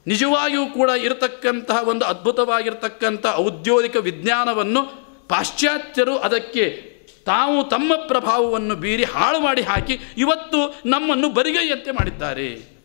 ನಿಜವಾಗಿಯೂ ಕೂಡ ಇರತಕ್ಕಂತಹ ಒಂದು ಅದ್ಭುತವಾಗಿರ್ತಕ್ಕಂಥ ಔದ್ಯೋಗಿಕ ವಿಜ್ಞಾನವನ್ನು ಪಾಶ್ಚಾತ್ಯರು ಅದಕ್ಕೆ ತಾವು ತಮ್ಮ ಪ್ರಭಾವವನ್ನು ಬೀರಿ ಹಾಳು ಮಾಡಿ ಹಾಕಿ ಇವತ್ತು ನಮ್ಮನ್ನು ಬರಿಗೈಯಂತೆ ಮಾಡಿದ್ದಾರೆ.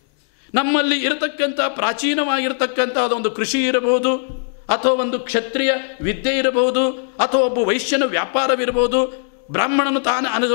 ನಮ್ಮಲ್ಲಿ ಇರತಕ್ಕಂಥ, ಪ್ರಾಚೀನವಾಗಿರ್ತಕ್ಕಂಥ ಅದೊಂದು ಕೃಷಿ ಇರಬಹುದು, ಅಥವಾ ಒಂದು ಕ್ಷತ್ರಿಯ ವಿದ್ಯೆ ಇರಬಹುದು, ಅಥವಾ ಒಬ್ಬ ವೈಶ್ಯನ ವ್ಯಾಪಾರವಿರಬಹುದು. ಬ್ರಾಹ್ಮಣನು ತಾನು ಅನು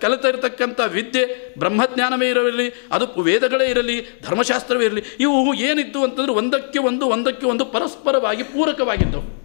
ಕಲಿತ ಇರತಕ್ಕಂಥ ವಿದ್ಯೆ ಬ್ರಹ್ಮಜ್ಞಾನವೇ ಇರಲಿ, ಅದಕ್ಕೂ ವೇದಗಳೇ ಇರಲಿ, ಧರ್ಮಶಾಸ್ತ್ರವೇ ಇರಲಿ, ಇವು ಏನಿದ್ದು ಅಂತಂದ್ರೆ ಒಂದಕ್ಕೆ ಒಂದು ಒಂದಕ್ಕೆ ಒಂದು ಪರಸ್ಪರವಾಗಿ ಪೂರಕವಾಗಿದ್ದವು.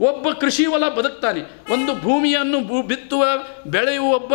ಒಬ್ಬ ಕೃಷಿ ಹೊಲ ಬದುಕ್ತಾನೆ. ಒಂದು ಭೂಮಿಯನ್ನು ಭೂ ಬಿತ್ತುವ, ಬೆಳೆಯುವ ಒಬ್ಬ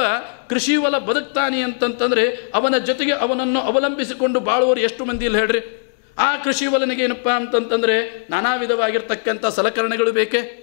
ಕೃಷಿ ಹೊಲ ಬದುಕ್ತಾನೆ ಅಂತಂತಂದರೆ ಅವನ ಜೊತೆಗೆ ಅವನನ್ನು ಅವಲಂಬಿಸಿಕೊಂಡು ಬಾಳುವರು ಎಷ್ಟು ಮಂದಿ ಇಲ್ಲ ಹೇಳ್ರಿ? ಆ ಕೃಷಿ ಹೊಲನಿಗೆ ಏನಪ್ಪ ಅಂತಂತಂದರೆ ನಾನಾ ವಿಧವಾಗಿರ್ತಕ್ಕಂಥ ಸಲಕರಣೆಗಳು ಬೇಕೇ?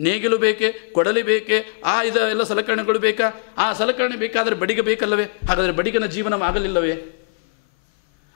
ನೇಗಿಲು ಬೇಕೆ? ಕೊಡಲಿ ಬೇಕೆ? ಆ ಇದ ಎಲ್ಲ ಸಲಕರಣೆಗಳು ಬೇಕಾ? ಆ ಸಲಕರಣೆ ಬೇಕಾದರೆ ಬಡಿಗೆ ಬೇಕಲ್ಲವೇ? ಹಾಗಾದರೆ ಬಡಿಗನ ಜೀವನ ಆಗಲಿಲ್ಲವೇ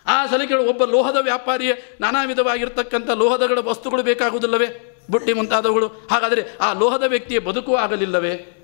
ಆ ಸಲಕರಣೆ ಒಬ್ಬ ಲೋಹದ ವ್ಯಾಪಾರಿಯ ನಾನಾ ವಿಧವಾಗಿರ್ತಕ್ಕಂಥ ಲೋಹದಗಳ ವಸ್ತುಗಳು ಬೇಕಾಗುವುದಿಲ್ಲವೇ ಬುಟ್ಟಿ ಮುಂತಾದವುಗಳು. ಹಾಗಾದರೆ ಆ ಲೋಹದ ವ್ಯಕ್ತಿಯ ಬದುಕು ಆಗಲಿಲ್ಲವೇ?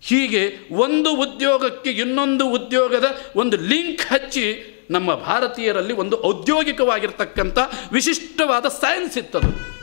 ಹೀಗೆ ಒಂದು ಉದ್ಯೋಗಕ್ಕೆ ಇನ್ನೊಂದು ಉದ್ಯೋಗದ ಒಂದು ಲಿಂಕ್ ಹಚ್ಚಿ ನಮ್ಮ ಭಾರತೀಯರಲ್ಲಿ ಒಂದು ಔದ್ಯೋಗಿಕವಾಗಿರ್ತಕ್ಕಂಥ ವಿಶಿಷ್ಟವಾದ ಸೈನ್ಸ್ ಇತ್ತದು.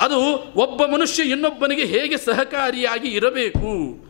ಅದು ಒಬ್ಬ ಮನುಷ್ಯ ಇನ್ನೊಬ್ಬನಿಗೆ ಹೇಗೆ ಸಹಕಾರಿಯಾಗಿ ಇರಬೇಕು?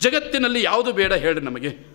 ಜಗತ್ತಿನಲ್ಲಿ ಯಾವುದು ಬೇಡ ಹೇಳಿ ನಮಗೆ.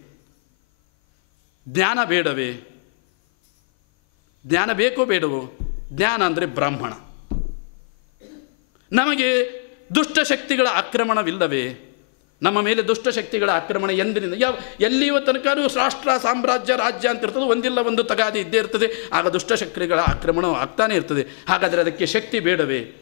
ಜ್ಞಾನ ಬೇಡವೇ? ಜ್ಞಾನ ಬೇಕೋ ಬೇಡವೋ? ಜ್ಞಾನ ಅಂದರೆ ಬ್ರಾಹ್ಮಣ. ನಮಗೆ ದುಷ್ಟಶಕ್ತಿಗಳ ಆಕ್ರಮಣವಿಲ್ಲವೇ? ನಮ್ಮ ಮೇಲೆ ದುಷ್ಟಶಕ್ತಿಗಳ ಆಕ್ರಮಣ ಎಂದಿನಿಂದ ಯಾವ ಎಲ್ಲಿಯೋ ತನಕನೂ ರಾಷ್ಟ್ರ, ಸಾಮ್ರಾಜ್ಯ, ರಾಜ್ಯ ಅಂತ ಇರ್ತದೆ. ಒಂದಿಲ್ಲ, ಒಂದು ತಗಾದಿ ಇದ್ದೇ ಇರ್ತದೆ. ಆಗ ದುಷ್ಟಶಕ್ತಿಗಳ ಆಕ್ರಮಣ ಆಗ್ತಾನೆ ಇರ್ತದೆ. ಹಾಗಾದರೆ ಅದಕ್ಕೆ ಶಕ್ತಿ ಬೇಡವೇ?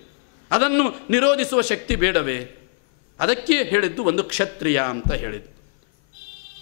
ಅದನ್ನು ನಿರೋಧಿಸುವ ಶಕ್ತಿ ಬೇಡವೇ? ಅದಕ್ಕೆ ಹೇಳಿದ್ದು ಒಂದು ಕ್ಷತ್ರಿಯ ಅಂತ ಹೇಳಿದ್ದು.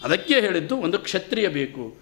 ಅದಕ್ಕೆ ಹೇಳಿದ್ದು ಒಂದು ಕ್ಷತ್ರಿಯ ಬೇಕು.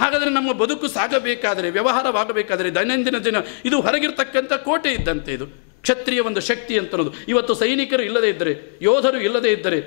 ಹಾಗಾದರೆ ನಮ್ಮ ಬದುಕು ಸಾಗಬೇಕಾದರೆ, ವ್ಯವಹಾರವಾಗಬೇಕಾದರೆ ದೈನಂದಿನ ದಿನ ಇದು ಹೊರಗಿರ್ತಕ್ಕಂಥ ಕೋಟೆ ಇದ್ದಂತೆ ಇದು. ಕ್ಷತ್ರಿಯ ಒಂದು ಶಕ್ತಿ ಅಂತನ್ನೋದು ಇವತ್ತು ಸೈನಿಕರು ಇಲ್ಲದೇ ಇದ್ದರೆ, ಯೋಧರು ಇಲ್ಲದೇ ಇದ್ದರೆ,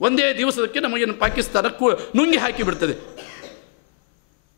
ಒಂದೇ ದಿವಸಕ್ಕೆ ನಮಗೇನು ಪಾಕಿಸ್ತಾನ ನುಂಗಿ ಹಾಕಿಬಿಡ್ತದೆ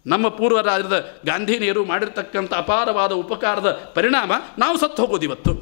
ನಮ್ಮ ಪೂರ್ವರಾಜದ ಗಾಂಧಿ ನೆಹರು ಮಾಡಿರ್ತಕ್ಕಂಥ ಅಪಾರವಾದ ಉಪಕಾರದ ಪರಿಣಾಮ ನಾವು ಸತ್ತು ಹೋಗೋದು ಇವತ್ತು.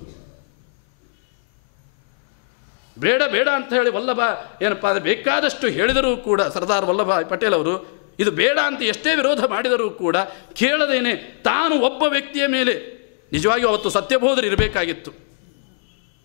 ಬೇಡ ಬೇಡ ಅಂತ ಹೇಳಿ ವಲ್ಲಭ ಏನಪ್ಪ ಅಂದರೆ ಬೇಕಾದಷ್ಟು ಹೇಳಿದರೂ ಕೂಡ ಸರ್ದಾರ್ ವಲ್ಲಭಾಯ್ ಪಟೇಲ್ ಅವರು, ಇದು ಬೇಡ ಅಂತ ಎಷ್ಟೇ ವಿರೋಧ ಮಾಡಿದರೂ ಕೂಡ ಕೇಳದೇನೆ ತಾನು ಒಬ್ಬ ವ್ಯಕ್ತಿಯ ಮೇಲೆ ನಿಜವಾಗಿಯೂ ಅವತ್ತು ಸತ್ಯಬೋಧರು ಇರಬೇಕಾಗಿತ್ತು.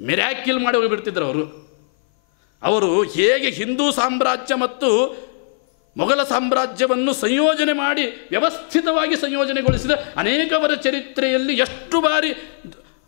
ಮೆರ್ಯಾಕಿಲ್ ಮಾಡಿ ಹೋಗಿಬಿಡ್ತಿದ್ರು ಅವರು. ಅವರು ಹೇಗೆ ಹಿಂದೂ ಸಾಮ್ರಾಜ್ಯ ಮತ್ತು ಮೊಘಲ ಸಾಮ್ರಾಜ್ಯವನ್ನು ಸಂಯೋಜನೆ ಮಾಡಿ ವ್ಯವಸ್ಥಿತವಾಗಿ ಸಂಯೋಜನೆಗೊಳಿಸಿದ. ಅನೇಕವರ ಚರಿತ್ರೆಯಲ್ಲಿ ಎಷ್ಟು ಬಾರಿ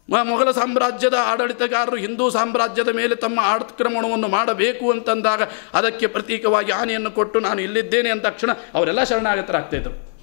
ಮೊಘಲ ಸಾಮ್ರಾಜ್ಯದ ಆಡಳಿತಗಾರರು ಹಿಂದೂ ಸಾಮ್ರಾಜ್ಯದ ಮೇಲೆ ತಮ್ಮ ಆಕ್ರಮಣವನ್ನು ಮಾಡಬೇಕು ಅಂತಂದಾಗ ಅದಕ್ಕೆ ಪ್ರತೀಕವಾಗಿ ಹಾನಿಯನ್ನು ಕೊಟ್ಟು ನಾನು ಇಲ್ಲಿದ್ದೇನೆ ಅಂದ ತಕ್ಷಣ ಅವರೆಲ್ಲ ಶರಣಾಗತರಾಗ್ತಾಯಿದ್ರು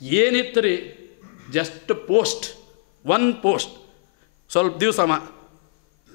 ಏನಿತ್ತು ರೀ ಜಸ್ಟ್ ಪೋಸ್ಟ್ ಒನ್ ಪೋಸ್ಟ್ ಸ್ವಲ್ಪ ದಿವಸ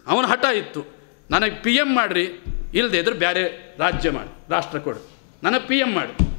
ಅವನ ಹಠ ಇತ್ತು. ನನಗೆ ಪಿ ಎಂ ಮಾಡಿರಿ. ಇಲ್ಲದೆ ಇದ್ರೆ ಬೇರೆ ರಾಜ್ಯ ಮಾಡಿ. ರಾಷ್ಟ್ರ ಕೊಡು. ನನಗೆ ಪಿ ಎಂ ಮಾಡಿ.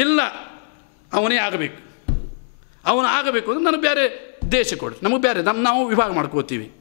ಇಲ್ಲ, ಅವನೇ ಆಗಬೇಕು. ಅವನು ಆಗಬೇಕು ಅಂದ್ರೆ ನನಗೆ ಬೇರೆ ದೇಶ ಕೊಡು. ನಮಗೆ ಬೇರೆ ನಮ್ಮ ನಾವು ವಿಭಾಗ ಮಾಡ್ಕೋತೀವಿ.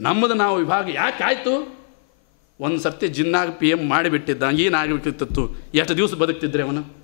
ನಮ್ಮದು ನಾವು ವಿಭಾಗ ಯಾಕೆ ಆಯಿತು? ಒಂದು ಸರ್ತಿ ಜಿನ್ನಾಗಿ ಪಿ ಎಂ ಮಾಡಿಬಿಟ್ಟಿದ್ದ ಏನಾಗಬೇಕಿತ್ತು ಎಷ್ಟು ದಿವಸ ಬದುಕ್ತಿದ್ರೆ ಅವನು?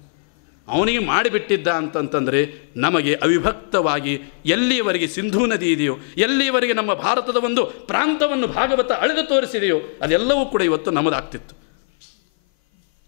ಅವನಿಗೆ ಮಾಡಿಬಿಟ್ಟಿದ್ದ ಅಂತಂತಂದರೆ ನಮಗೆ ಅವಿಭಕ್ತವಾಗಿ ಎಲ್ಲಿಯವರೆಗೆ ಸಿಂಧೂ ನದಿ ಇದೆಯೋ, ಎಲ್ಲಿಯವರೆಗೆ ನಮ್ಮ ಭಾರತದ ಒಂದು ಪ್ರಾಂತವನ್ನು ಭಾಗವತ ಅಳೆದು ತೋರಿಸಿದೆಯೋ, ಅದೆಲ್ಲವೂ ಕೂಡ ಇವತ್ತು ನಮ್ಮದಾಗ್ತಿತ್ತು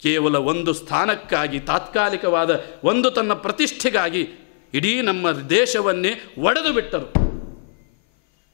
ಕೇವಲ ಒಂದು ಸ್ಥಾನಕ್ಕಾಗಿ, ತಾತ್ಕಾಲಿಕವಾದ ಒಂದು ತನ್ನ ಪ್ರತಿಷ್ಠೆಗಾಗಿ ಇಡೀ ನಮ್ಮ ದೇಶವನ್ನೇ ಒಡೆದು ಬಿಟ್ಟರು.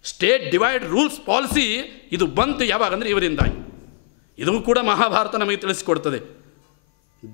ಸ್ಟೇಟ್ ಡಿವೈಡ್ ರೂಲ್ಸ್ ಪಾಲಿಸಿ ಇದು ಬಂತು ಯಾವಾಗ ಅಂದರೆ ಇವರಿಂದಾಗಿ. ಇದು ಕೂಡ ಮಹಾಭಾರತ ನಮಗೆ ತಿಳಿಸಿಕೊಡ್ತದೆ.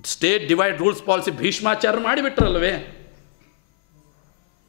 State divide rules policy Bhishmachar ಮಾಡಿಬಿಟ್ರಲ್ವೇ?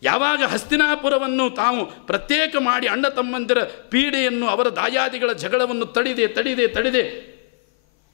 ಯಾವಾಗ ಹಸ್ತಿನಾಪುರವನ್ನು ತಾವು ಪ್ರತ್ಯೇಕ ಮಾಡಿ ಅಣ್ಣ ತಮ್ಮಂದಿರ ಪೀಡೆಯನ್ನು ಅವರ ದಾಯಾದಿಗಳ ಜಗಳವನ್ನು ತಡಿದೆ ತಡಿದೆ ತಡಿದೆ,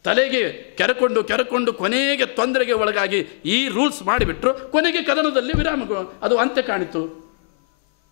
ತಲೆಗೆ ಕೆರಕೊಂಡು ಕೆರಕೊಂಡು ಕೊನೆಗೆ ತೊಂದರೆಗೆ ಒಳಗಾಗಿ ಈ ರೂಲ್ಸ್ ಮಾಡಿಬಿಟ್ರು. ಕೊನೆಗೆ ಕದನದಲ್ಲಿ ವಿರಾಮ ಅದು ಅಂತ್ಯ ಕಾಣಿತು.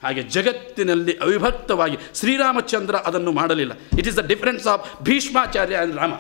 ಹಾಗೆ ಜಗತ್ತಿನಲ್ಲಿ ಅವಿಭಕ್ತವಾಗಿ ಶ್ರೀರಾಮಚಂದ್ರ ಅದನ್ನು ಮಾಡಲಿಲ್ಲ. It is the difference of Bhishmacharya and Rama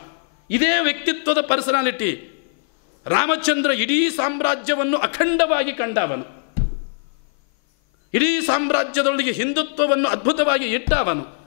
ಇದೇ ವ್ಯಕ್ತಿತ್ವದ ಪರ್ಸನಾಲಿಟಿ ರಾಮಚಂದ್ರ ಇಡೀ ಸಾಮ್ರಾಜ್ಯವನ್ನು ಅಖಂಡವಾಗಿ ಕಂಡವನು. ಇಡೀ ಸಾಮ್ರಾಜ್ಯದೊಳಗೆ ಹಿಂದುತ್ವವನ್ನು ಅದ್ಭುತವಾಗಿ ಇಟ್ಟವನು.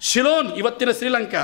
ಶಿಲೋನ್, ಇವತ್ತಿನ ಶ್ರೀಲಂಕಾ.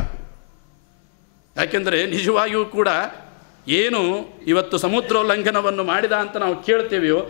ಯಾಕೆಂದರೆ ನಿಜವಾಗಿಯೂ ಕೂಡ ಏನು ಇವತ್ತು ಸಮುದ್ರೋಲ್ಲಂಘನವನ್ನು ಮಾಡಿದ ಅಂತ ನಾವು ಕೇಳ್ತೇವೆಯೋ,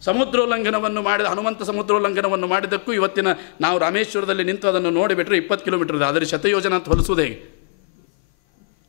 ಸಮುದ್ರೋಲ್ಲಂಘನವನ್ನು ಮಾಡಿದ, ಹನುಮಂತ ಸಮುದ್ರೋಲ್ಲಂಘನವನ್ನು ಮಾಡಿದ್ದಕ್ಕೂ ಇವತ್ತಿನ ನಾವು ರಾಮೇಶ್ವರದಲ್ಲಿ ನಿಂತು ಅದನ್ನು ನೋಡಿಬಿಟ್ರೆ ಇಪ್ಪತ್ತು ಕಿಲೋಮೀಟರ್ ಇದೆ. ಆದರೆ ಶತಯೋಜನ ಅಂತ ಹೊಲಿಸೋದು ಹೇಗೆ?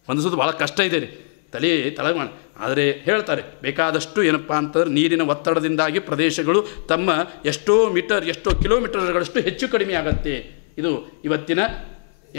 ಹೊಲಿಸೋದು ಭಾಳ ಕಷ್ಟ ಇದೆ. ರೀ ತಲೆ ತಲೆ ಮಾಡಿ ಆದರೆ ಹೇಳ್ತಾರೆ, ಬೇಕಾದಷ್ಟು ಏನಪ್ಪ ಅಂತಂದ್ರೆ ನೀರಿನ ಒತ್ತಡದಿಂದಾಗಿ ಪ್ರದೇಶಗಳು ತಮ್ಮ ಎಷ್ಟೋ ಮೀಟರ್, ಎಷ್ಟೋ ಕಿಲೋಮೀಟರ್ಗಳಷ್ಟು ಹೆಚ್ಚು ಕಡಿಮೆ ಆಗತ್ತೆ. ಇದು ಇವತ್ತಿನ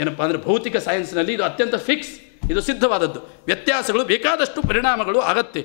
ಏನಪ್ಪ ಅಂದರೆ ಭೌತಿಕ ಸೈನ್ಸ್ನಲ್ಲಿ ಇದು ಅತ್ಯಂತ ಫಿಕ್ಸ್, ಇದು ಸಿದ್ಧವಾದದ್ದು. ವ್ಯತ್ಯಾಸಗಳು ಬೇಕಾದಷ್ಟು ಪರಿಣಾಮಗಳು ಆಗತ್ತೆ.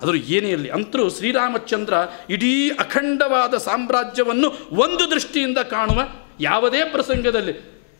ಅದ್ರ ಏನೇ ಇರಲಿ ಅಂತರೂ ಶ್ರೀರಾಮಚಂದ್ರ ಇಡೀ ಅಖಂಡವಾದ ಸಾಮ್ರಾಜ್ಯವನ್ನು ಒಂದು ದೃಷ್ಟಿಯಿಂದ ಕಾಣುವ ಯಾವುದೇ ಪ್ರಸಂಗದಲ್ಲಿ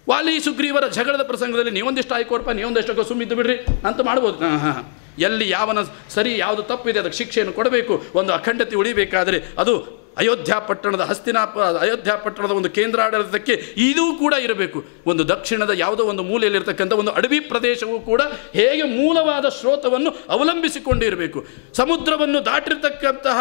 ವಾಲಿ ಸುಗ್ರೀವರ ಜಗಳದ ಪ್ರಸಂಗದಲ್ಲಿ ನೀವೊಂದಿಷ್ಟು ಆಯ್ಕೋರಪ್ಪ ನೀವೊಂದಿಷ್ಟು ಸುಮ್ಮಿದ್ದು ಬಿಡ್ರಿ, ಅಂತ ಮಾಡ್ಬೋದು. ಹಾಂ ಹಾಂ. ಎಲ್ಲಿ ಯಾವನ ಸರಿ ಯಾವುದು ತಪ್ಪಿದೆ ಅದಕ್ಕೆ ಶಿಕ್ಷೆಯನ್ನು ಕೊಡಬೇಕು, ಒಂದು ಅಖಂಡತೆ ಉಳಿಬೇಕಾದರೆ ಅದು ಅಯೋಧ್ಯ ಪಟ್ಟಣದ ಹಸ್ತಿನಾಪ, ಅಯೋಧ್ಯ ಪಟ್ಟಣದ ಒಂದು ಕೇಂದ್ರಾಡಳಿತಕ್ಕೆ ಇದೂ ಕೂಡ ಇರಬೇಕು. ಒಂದು ದಕ್ಷಿಣದ ಯಾವುದೋ ಒಂದು ಮೂಲೆಯಲ್ಲಿರ್ತಕ್ಕಂಥ ಒಂದು ಅಡವಿ ಪ್ರದೇಶವೂ ಕೂಡ ಹೇಗೆ ಮೂಲವಾದ ಸ್ರೋತವನ್ನು ಅವಲಂಬಿಸಿಕೊಂಡಿರಬೇಕು. ಸಮುದ್ರವನ್ನು ದಾಟಿರ್ತಕ್ಕಂತಹ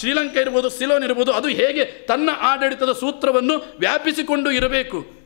ಶ್ರೀಲಂಕಾ ಇರ್ಬೋದು, ಸಿಲೋನ್ ಇರ್ಬೋದು, ಅದು ಹೇಗೆ ತನ್ನ ಆಡಳಿತದ ಸೂತ್ರವನ್ನು ವ್ಯಾಪಿಸಿಕೊಂಡು ಇರಬೇಕು.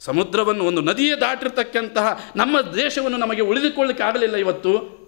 ಸಮುದ್ರವನ್ನು ಒಂದು ನದಿಯೇ ದಾಟಿರ್ತಕ್ಕಂತಹ ನಮ್ಮ ದೇಶವನ್ನು ನಮಗೆ ಉಳಿದುಕೊಳ್ಳಿಕ್ಕೆ ಆಗಲಿಲ್ಲ ಇವತ್ತು.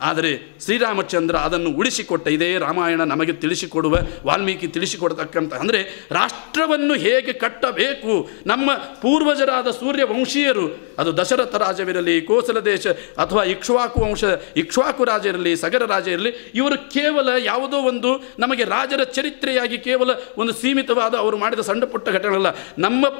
ಆದರೆ ಶ್ರೀರಾಮಚಂದ್ರ ಅದನ್ನು ಉಳಿಸಿಕೊಟ್ಟ, ಇದೇ ರಾಮಾಯಣ ನಮಗೆ ತಿಳಿಸಿಕೊಡುವ, ವಾಲ್ಮೀಕಿ ತಿಳಿಸಿಕೊಡ್ತಕ್ಕಂಥ, ಅಂದರೆ ರಾಷ್ಟ್ರವನ್ನು ಹೇಗೆ ಕಟ್ಟಬೇಕು? ನಮ್ಮ ಪೂರ್ವಜರಾದ ಸೂರ್ಯ ವಂಶೀಯರು ಅದು ದಶರಥ ರಾಜವಿರಲಿ, ಕೋಸಲ ದೇಶ, ಅಥವಾ ಇಕ್ಷ್ವಾಕು ವಂಶ, ಇಕ್ಷ್ವಾಕು ರಾಜ ಇರಲಿ ಸಗರ ರಾಜ ಇರಲಿ ಇವರು ಕೇವಲ ಯಾವುದೋ ಒಂದು ನಮಗೆ ರಾಜರ ಚರಿತ್ರೆಯಾಗಿ ಕೇವಲ ಒಂದು ಸೀಮಿತವಾದ ಅವರು ಮಾಡಿದ ಸಣ್ಣ ಪುಟ್ಟ ಘಟನೆಗಳಲ್ಲ, ನಮ್ಮ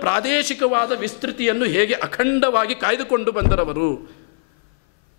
ಪ್ರಾದೇಶಿಕವಾದ ವಿಸ್ತೃತಿಯನ್ನು ಹೇಗೆ ಅಖಂಡವಾಗಿ ಕಾಯ್ದುಕೊಂಡು ಬಂದರವರು?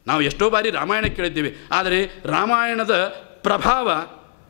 ನಾವು ಎಷ್ಟೋ ಬಾರಿ ರಾಮಾಯಣ ಕೇಳಿದ್ದೀವಿ. ಆದರೆ ರಾಮಾಯಣದ ಪ್ರಭಾವ,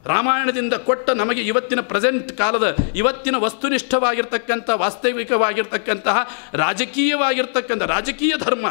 ರಾಮಾಯಣದಿಂದ ಕೊಟ್ಟ ನಮಗೆ ಇವತ್ತಿನ ಪ್ರೆಸೆಂಟ್ ಕಾಲದ ಇವತ್ತಿನ ವಸ್ತುನಿಷ್ಠವಾಗಿರ್ತಕ್ಕಂಥ, ವಾಸ್ತವಿಕವಾಗಿರ್ತಕ್ಕಂತಹ, ರಾಜಕೀಯವಾಗಿರ್ತಕ್ಕಂಥ, ರಾಜಕೀಯ ಧರ್ಮ.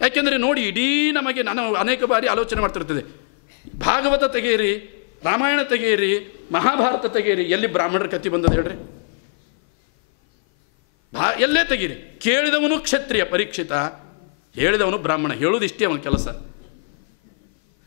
ಯಾಕೆಂದರೆ ನೋಡಿ, ಇಡೀ ನಮಗೆ ನಾನು ಅನೇಕ ಬಾರಿ ಆಲೋಚನೆ ಮಾಡ್ತಿರ್ತದೆ. ಭಾಗವತ ತೆಗೆಯಿರಿ, ರಾಮಾಯಣ ತೆಗೆಯಿರಿ, ಮಹಾಭಾರತ ತೆಗೆಯಿರಿ, ಎಲ್ಲಿ ಬ್ರಾಹ್ಮಣರ ಕತಿ ಬಂದದ್ದು ಹೇಳ್ರಿ? ಭಾ, ಎಲ್ಲೇ ತೆಗೀರಿ ಕೇಳಿದವನು ಕ್ಷತ್ರಿಯ ಪರೀಕ್ಷಿತ. ಹೇಳಿದವನು ಬ್ರಾಹ್ಮಣ ಹೇಳುವುದಿಷ್ಟೇ ಅವನ ಕೆಲಸ.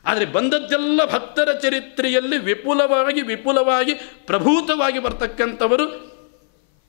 ಆದರೆ ಬಂದದ್ದೆಲ್ಲ ಭಕ್ತರ ಚರಿತ್ರೆಯಲ್ಲಿ ವಿಪುಲವಾಗಿ ವಿಪುಲವಾಗಿ, ಪ್ರಭೂತವಾಗಿ ಬರ್ತಕ್ಕಂಥವರು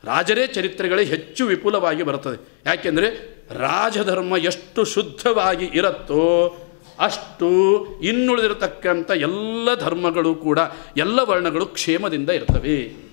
ರಾಜರೇ ಚರಿತ್ರೆಗಳೇ ಹೆಚ್ಚು ವಿಪುಲವಾಗಿ ಬರ್ತದೆ ಯಾಕೆಂದರೆ ರಾಜಧರ್ಮ ಎಷ್ಟು ಶುದ್ಧವಾಗಿ ಇರುತ್ತೋ ಅಷ್ಟು ಇನ್ನುಳಿದಿರತಕ್ಕಂಥ ಎಲ್ಲ ಧರ್ಮಗಳು ಕೂಡ, ಎಲ್ಲ ವರ್ಣಗಳು ಕ್ಷೇಮದಿಂದ ಇರ್ತವೆ.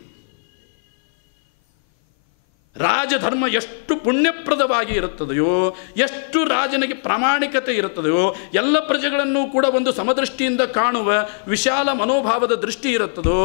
ರಾಜಧರ್ಮ ಎಷ್ಟು ಪುಣ್ಯಪ್ರದವಾಗಿ ಇರುತ್ತದೆಯೋ, ಎಷ್ಟು ರಾಜನಿಗೆ ಪ್ರಾಮಾಣಿಕತೆ ಇರುತ್ತದೆಯೋ, ಎಲ್ಲ ಪ್ರಜೆಗಳನ್ನು ಕೂಡ ಒಂದು ಸಮದೃಷ್ಟಿಯಿಂದ ಕಾಣುವ ವಿಶಾಲ ಮನೋಭಾವದ ದೃಷ್ಟಿ ಇರುತ್ತದೋ,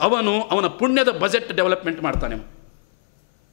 ಅವನು ಅವನ ಪುಣ್ಯದ ಬಜೆಟ್ ಡೆವಲಪ್ಮೆಂಟ್ ಮಾಡ್ತಾನೆ.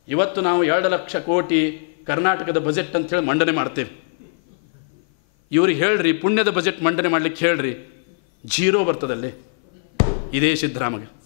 ಇವತ್ತು ನಾವು ಎರಡು ಲಕ್ಷ ಕೋಟಿ ಕರ್ನಾಟಕದ ಬಜೆಟ್ ಅಂತೇಳಿ ಮಂಡನೆ ಮಾಡ್ತೇವೆ. ಇವ್ರಿಗೆ ಹೇಳ್ರಿ, ಪುಣ್ಯದ ಬಜೆಟ್ ಮಂಡನೆ ಮಾಡಲಿಕ್ಕೆ ಹೇಳ್ರಿ. ಜೀರೋ ಬರ್ತದಲ್ಲಿ. ಇದೇ ಸಿದ್ದರಾಮಯ್ಯ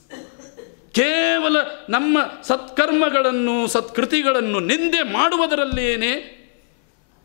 ಕೇವಲ ನಮ್ಮ ಸತ್ಕರ್ಮಗಳನ್ನು, ಸತ್ಕೃತಿಗಳನ್ನು ನಿಂದೆ ಮಾಡುವುದರಲ್ಲೇನೆ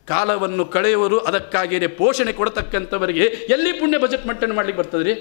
ಕಾಲವನ್ನು ಕಳೆಯುವರು. ಅದಕ್ಕಾಗಿಯೇ ಪೋಷಣೆ ಕೊಡತಕ್ಕಂಥವರಿಗೆ ಎಲ್ಲಿ ಪುಣ್ಯ ಬಜೆಟ್ ಮಂಟನೆ ಮಾಡಲಿಕ್ಕೆ ಬರ್ತದೆ ರೀ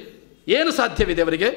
ಏನು ಸಾಧ್ಯವಿದೆ ಅವರಿಗೆ?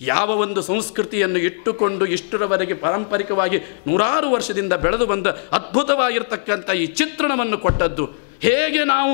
ಯಾವ ಒಂದು ಸಂಸ್ಕೃತಿಯನ್ನು ಇಟ್ಟುಕೊಂಡು ಇಷ್ಟರವರೆಗೆ ಪಾರಂಪರಿಕವಾಗಿ ನೂರಾರು ವರ್ಷದಿಂದ ಬೆಳೆದು ಬಂದ ಅದ್ಭುತವಾಗಿರ್ತಕ್ಕಂಥ ಈ ಚಿತ್ರಣವನ್ನು ಕೊಟ್ಟದ್ದು ಹೇಗೆ ನಾವು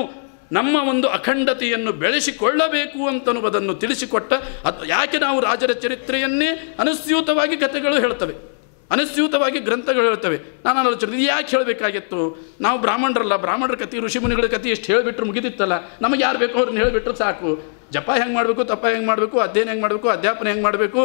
ನಮ್ಮ ಒಂದು ಅಖಂಡತೆಯನ್ನು ಬೆಳೆಸಿಕೊಳ್ಳಬೇಕು ಅಂತನ್ನುವುದನ್ನು ತಿಳಿಸಿಕೊಟ್ಟ ಅದು ಯಾಕೆ ನಾವು ರಾಜರ ಚರಿತ್ರೆಯನ್ನೇ ಅನುಸ್ಯೂತವಾಗಿ ಕಥೆಗಳು ಹೇಳ್ತವೆ? ಅನುಸ್ಯೂತವಾಗಿ ಗ್ರಂಥಗಳು ಹೇಳ್ತವೆ. ನಾನು ಆಲೋಚನೆ ಇದು ಯಾಕೆ ಹೇಳಬೇಕಾಗಿತ್ತು? ನಾವು ಬ್ರಾಹ್ಮಣರಲ್ಲ, ಬ್ರಾಹ್ಮಣರ ಕಥೆ, ಋಷಿಮುನಿಗಳ ಕಥೆ ಎಷ್ಟು ಹೇಳಿಬಿಟ್ರು ಮುಗಿದಿತ್ತಲ್ಲ. ನಮಗೆ ಯಾರು ಬೇಕೋ ಅವ್ರನ್ನ ಹೇಳಿಬಿಟ್ರು ಸಾಕು. ಜಪ ಹೆಂಗೆ ಮಾಡಬೇಕು, ತಪ ಹೆಂಗೆ ಮಾಡಬೇಕು, ಅಧ್ಯಯನ ಹೆಂಗೆ ಮಾಡಬೇಕು, ಅಧ್ಯಾಪನ ಹೆಂಗೆ ಮಾಡಬೇಕು?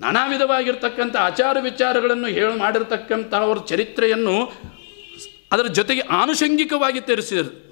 ನಾನಾ ವಿಧವಾಗಿರ್ತಕ್ಕಂಥ ಆಚಾರ ವಿಚಾರಗಳನ್ನು ಹೇಳಿ ಮಾಡಿರ್ತಕ್ಕಂಥ ಅವ್ರ ಚರಿತ್ರೆಯನ್ನು ಅದರ ಜೊತೆಗೆ ಆನುಷಂಗಿಕವಾಗಿ ಸೇರಿಸಿದರು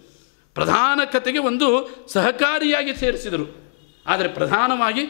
ಪ್ರಧಾನ ಕಥೆಗೆ ಒಂದು ಸಹಕಾರಿಯಾಗಿ ಸೇರಿಸಿದರು. ಆದರೆ ಪ್ರಧಾನವಾಗಿ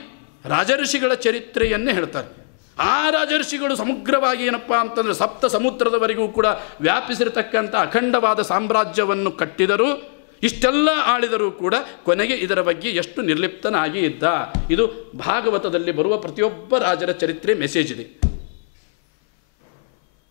ರಾಜಋಷಿಗಳ ಚರಿತ್ರೆಯನ್ನೇ ಹೇಳ್ತಾರೆ. ಆ ರಾಜಋಷಿಗಳು ಸಮಗ್ರವಾಗಿ ಏನಪ್ಪ ಅಂತಂದರೆ ಸಪ್ತ ಸಮುದ್ರದವರೆಗೂ ಕೂಡ ವ್ಯಾಪಿಸಿರತಕ್ಕಂಥ ಅಖಂಡವಾದ ಸಾಮ್ರಾಜ್ಯವನ್ನು ಕಟ್ಟಿದರು. ಇಷ್ಟೆಲ್ಲ ಆಳಿದರೂ ಕೂಡ ಕೊನೆಗೆ ಇದರ ಬಗ್ಗೆ ಎಷ್ಟು ನಿರ್ಲಿಪ್ತನಾಗಿ ಇದ್ದ. ಇದು ಭಾಗವತದಲ್ಲಿ ಬರುವ ಪ್ರತಿಯೊಬ್ಬ ರಾಜರ ಚರಿತ್ರೆ ಮೆಸೇಜ್ ಇದೆ.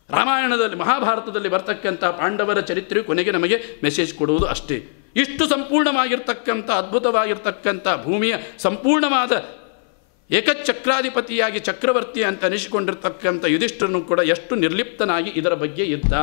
ರಾಮಾಯಣದಲ್ಲಿ ಮಹಾಭಾರತದಲ್ಲಿ ಬರ್ತಕ್ಕಂಥ ಪಾಂಡವರ ಚರಿತ್ರೆಯು ಕೊನೆಗೆ ನಮಗೆ ಮೆಸೇಜ್ ಕೊಡುವುದು ಅಷ್ಟೇ. ಇಷ್ಟು ಸಂಪೂರ್ಣವಾಗಿರ್ತಕ್ಕಂಥ ಅದ್ಭುತವಾಗಿರ್ತಕ್ಕಂಥ ಭೂಮಿಯ ಸಂಪೂರ್ಣವಾದ ಏಕಚಕ್ರಾಧಿಪತಿಯಾಗಿ ಚಕ್ರವರ್ತಿ ಅಂತ ಅನಿಸಿಕೊಂಡಿರ್ತಕ್ಕಂಥ ಯುಧಿಷ್ಠರನು ಕೂಡ ಎಷ್ಟು ನಿರ್ಲಿಪ್ತನಾಗಿ ಇದರ ಬಗ್ಗೆ ಇದ್ದ.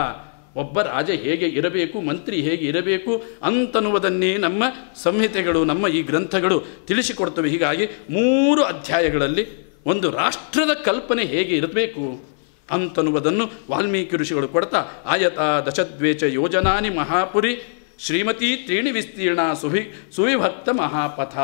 ಒಬ್ಬ ರಾಜ ಹೇಗೆ ಇರಬೇಕು, ಮಂತ್ರಿ ಹೇಗೆ ಇರಬೇಕು ಅಂತನ್ನುವುದನ್ನೇ ನಮ್ಮ ಸಂಹಿತೆಗಳು, ನಮ್ಮ ಈ ಗ್ರಂಥಗಳು ತಿಳಿಸಿಕೊಡ್ತವೆ. ಹೀಗಾಗಿ ಮೂರು ಅಧ್ಯಾಯಗಳಲ್ಲಿ ಒಂದು ರಾಷ್ಟ್ರದ ಕಲ್ಪನೆ ಹೇಗೆ ಇರಬೇಕು ಅಂತನ್ನುವುದನ್ನು ವಾಲ್ಮೀಕಿ ಋಷಿಗಳು ಕೊಡ್ತಾ, ಆಯತ ದಶದ್ವೇಚ ಯೋಜನಾನಿ ಮಹಾಪುರಿ ಶ್ರೀಮತಿ ತ್ರೀಣಿ ವಿಸ್ತೀರ್ಣ ಸುಭಿ ಸುವಿಭಕ್ತ ಮಹಾಪಥ.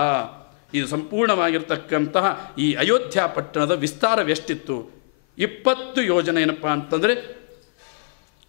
ಇದು ಸಂಪೂರ್ಣವಾಗಿರ್ತಕ್ಕಂತಹ ಈ ಅಯೋಧ್ಯ ಪಟ್ಟಣದ ವಿಸ್ತಾರವೆಷ್ಟಿತ್ತು? ಇಪ್ಪತ್ತು ಯೋಜನೆ ಏನಪ್ಪ ಅಂತಂದರೆ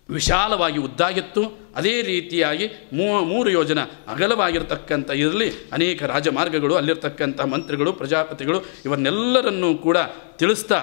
ವಿಶಾಲವಾಗಿ ಉದ್ದಾಗಿತ್ತು. ಅದೇ ರೀತಿಯಾಗಿ ಮೂ ಮೂರು ಯೋಜನ ಅಗಲವಾಗಿರ್ತಕ್ಕಂಥ ಇದರಲ್ಲಿ ಅನೇಕ ರಾಜಮಾರ್ಗಗಳು, ಅಲ್ಲಿರ್ತಕ್ಕಂಥ ಮಂತ್ರಿಗಳು, ಪ್ರಜಾಪತಿಗಳು ಇವನ್ನೆಲ್ಲರನ್ನೂ ಕೂಡ ತಿಳಿಸ್ತಾ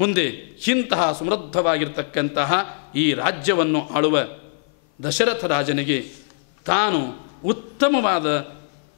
ಮುಂದೆ ಇಂತಹ ಸಮೃದ್ಧವಾಗಿರ್ತಕ್ಕಂತಹ ಈ ರಾಜ್ಯವನ್ನು ಆಳುವ ದಶರಥ ರಾಜನಿಗೆ ತಾನು ಉತ್ತಮವಾದ,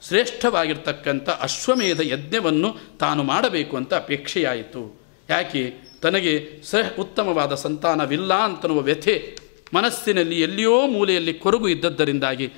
ಶ್ರೇಷ್ಠವಾಗಿರ್ತಕ್ಕಂಥ ಅಶ್ವಮೇಧ ಯಜ್ಞವನ್ನು ತಾನು ಮಾಡಬೇಕು ಅಂತ ಅಪೇಕ್ಷೆಯಾಯಿತು. ಯಾಕೆ? ತನಗೆ ಸ ಉತ್ತಮವಾದ ಸಂತಾನವಿಲ್ಲ ಅಂತನ್ನುವ ವ್ಯಥೆ ಮನಸ್ಸಿನಲ್ಲಿ ಎಲ್ಲಿಯೋ ಮೂಲೆಯಲ್ಲಿ ಕೊರಗು ಇದ್ದದ್ದರಿಂದಾಗಿ.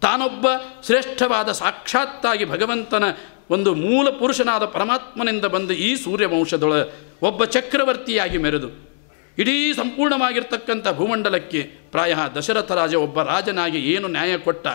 ತಾನೊಬ್ಬ ಶ್ರೇಷ್ಠವಾದ ಸಾಕ್ಷಾತ್ತಾಗಿ ಭಗವಂತನ ಒಂದು ಮೂಲ ಪುರುಷನಾದ ಪರಮಾತ್ಮನಿಂದ ಬಂದ ಈ ಸೂರ್ಯವಂಶದೊಳ ಒಬ್ಬ ಚಕ್ರವರ್ತಿಯಾಗಿ ಮೆರೆದು ಇಡೀ ಸಂಪೂರ್ಣವಾಗಿರ್ತಕ್ಕಂಥ ಭೂಮಂಡಲಕ್ಕೆ ಪ್ರಾಯ ದಶರಥ ರಾಜ ಒಬ್ಬ ರಾಜನಾಗಿ ಏನು ನ್ಯಾಯ ಕೊಟ್ಟ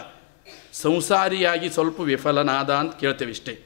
ಸಂಸಾರಿಯಾಗಿ ಸ್ವಲ್ಪ ವಿಫಲನಾದ ಅಂತ ಕೇಳ್ತೇವೆ ಇಷ್ಟೇ.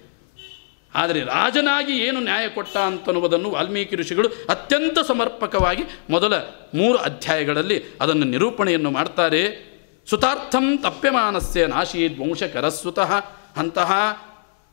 ಆದರೆ ರಾಜನಾಗಿ ಏನು ನ್ಯಾಯ ಕೊಟ್ಟ ಅಂತನ್ನುವುದನ್ನು ವಾಲ್ಮೀಕಿ ಋಷಿಗಳು ಅತ್ಯಂತ ಸಮರ್ಪಕವಾಗಿ ಮೊದಲ ಮೂರು ಅಧ್ಯಾಯಗಳಲ್ಲಿ ಅದನ್ನು ನಿರೂಪಣೆಯನ್ನು ಮಾಡ್ತಾರೆ. ಸುತಾರ್ಥಂ ತಪ್ಯಮಾನಸ್ಯ ನಾಶೀದ್ ವಂಶಕರಸ್ಸುತಃ ಅಂತಹ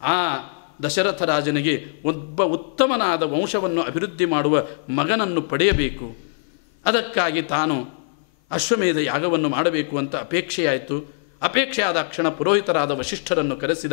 ಆ ದಶರಥ ರಾಜನಿಗೆ ಒಬ್ಬ ಉತ್ತಮನಾದ ವಂಶವನ್ನು ಅಭಿವೃದ್ಧಿ ಮಾಡುವ ಮಗನನ್ನು ಪಡೆಯಬೇಕು. ಅದಕ್ಕಾಗಿ ತಾನು ಅಶ್ವಮೇಧ ಯಾಗವನ್ನು ಮಾಡಬೇಕು ಅಂತ ಅಪೇಕ್ಷೆಯಾಯಿತು. ಅಪೇಕ್ಷೆಯಾದ ಕ್ಷಣ ಪುರೋಹಿತರಾದ ವಶಿಷ್ಠರನ್ನು ಕರೆಸಿದ.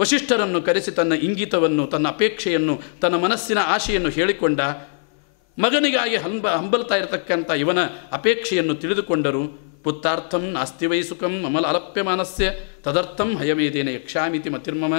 ವಶಿಷ್ಠರನ್ನು ಕರೆಸಿ ತನ್ನ ಇಂಗಿತವನ್ನು, ತನ್ನ ಅಪೇಕ್ಷೆಯನ್ನು, ತನ್ನ ಮನಸ್ಸಿನ ಆಶೆಯನ್ನು ಹೇಳಿಕೊಂಡ. ಮಗನಿಗಾಗಿ ಹಂಬ, ಹಂಬಲ್ತಾ ಇರತಕ್ಕಂಥ ಇವನ ಅಪೇಕ್ಷೆಯನ್ನು ತಿಳಿದುಕೊಂಡರು. ಪುತ್ತಾರ್ಥಂ ನಾಸ್ತಿ ವೈಸುಕಂ ಮಮಲ ಅಲಪ್ಯಮಾನಸ್ಯ ತದರ್ಥಂ ಹಯಮೇದೇನ ಯಕ್ಷಾಮಿತಿ ಮತಿರ್ಮಮ.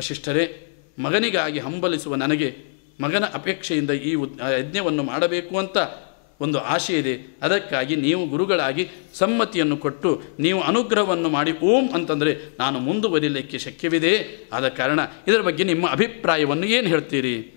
ವಶಿಷ್ಠರೇ ಮಗನಿಗಾಗಿ ಹಂಬಲಿಸುವ ನನಗೆ ಮಗನ ಅಪೇಕ್ಷೆಯಿಂದ ಈ ಯಜ್ಞವನ್ನು ಮಾಡಬೇಕು ಅಂತ ಒಂದು ಆಶೆ ಇದೆ. ಅದಕ್ಕಾಗಿ ನೀವು ಗುರುಗಳಾಗಿ ಸಮ್ಮತಿಯನ್ನು ಕೊಟ್ಟು ನೀವು ಅನುಗ್ರಹವನ್ನು ಮಾಡಿ ಓಂ ಅಂತಂದರೆ ನಾನು ಮುಂದುವರಿಲಿಕ್ಕೆ ಶಕ್ಯವಿದೆ. ಆದ ಕಾರಣ ಇದರ ಬಗ್ಗೆ ನಿಮ್ಮ ಅಭಿಪ್ರಾಯವನ್ನು ಏನು ಹೇಳ್ತೀರಿ?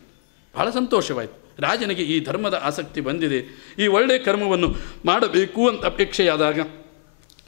ಬಹಳ ಸಂತೋಷವಾಯಿತು. ರಾಜನಿಗೆ ಈ ಧರ್ಮದ ಆಸಕ್ತಿ ಬಂದಿದೆ. ಈ ಒಳ್ಳೆಯ ಕರ್ಮವನ್ನು ಮಾಡಬೇಕು ಅಂತ ಅಪೇಕ್ಷೆಯಾದಾಗ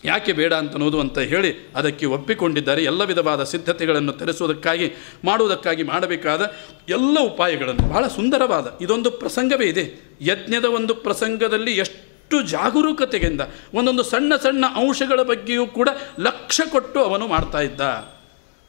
ಯಾಕೆ ಬೇಡ ಅಂತನ್ನೋದು ಅಂತ ಹೇಳಿ ಅದಕ್ಕೆ ಒಪ್ಪಿಕೊಂಡಿದ್ದಾರೆ. ಎಲ್ಲ ವಿಧವಾದ ಸಿದ್ಧತೆಗಳನ್ನು ತರಿಸುವುದಕ್ಕಾಗಿ, ಮಾಡುವುದಕ್ಕಾಗಿ ಮಾಡಬೇಕಾದ ಎಲ್ಲ ಉಪಾಯಗಳನ್ನು. ಬಹಳ ಸುಂದರವಾದ ಇದೊಂದು ಪ್ರಸಂಗವೇ ಇದೆ. ಯಜ್ಞದ ಒಂದು ಪ್ರಸಂಗದಲ್ಲಿ ಎಷ್ಟು ಜಾಗರೂಕತೆಯಿಂದ, ಒಂದೊಂದು ಸಣ್ಣ ಸಣ್ಣ ಅಂಶಗಳ ಬಗ್ಗೆಯೂ ಕೂಡ ಲಕ್ಷ್ಯ ಕೊಟ್ಟು ಅವನು ಮಾಡ್ತಾ ಇದ್ದ.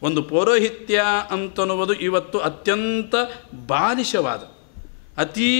ಒಂದು ಪೌರೋಹಿತ್ಯ ಅಂತನ್ನುವುದು ಇವತ್ತು ಅತ್ಯಂತ ಬಾಲಿಶವಾದ. ಅತೀ,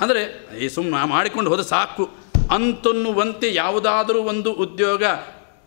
ಅಂದರೆ ಈ ಸುಮ್ಮನೆ ಮಾಡಿಕೊಂಡು ಹೋದ ಸಾಕು. ಅಂತನ್ನುವಂತೆ ಯಾವುದಾದರೂ ಒಂದು ಉದ್ಯೋಗ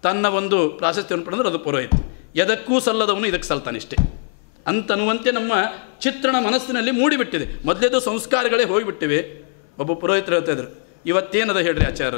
ತನ್ನ ಒಂದು ಪ್ರಾಶಸ್ತ್ಯವನ್ನು ಪಡೆದ್ರೆ ಅದು ಪುರೋಹಿತ. ಎದಕ್ಕೂ ಸಲ್ಲದವನು ಇದಕ್ಕೆ ಸಲ್ತಾನಿಷ್ಟೇ. ಅಂತನ್ನುವಂತೆ ನಮ್ಮ ಚಿತ್ರಣ ಮನಸ್ಸಿನಲ್ಲಿ ಮೂಡಿಬಿಟ್ಟಿದೆ. ಮೊದಲೇದು ಸಂಸ್ಕಾರಗಳೇ ಹೋಗಿಬಿಟ್ಟಿವೆ. ಒಬ್ಬ ಪುರೋಹಿತರು ಹೇಳ್ತಾ ಇದ್ರು, ಇವತ್ತೇನದ ಹೇಳ್ರಿ ಆಚಾರ?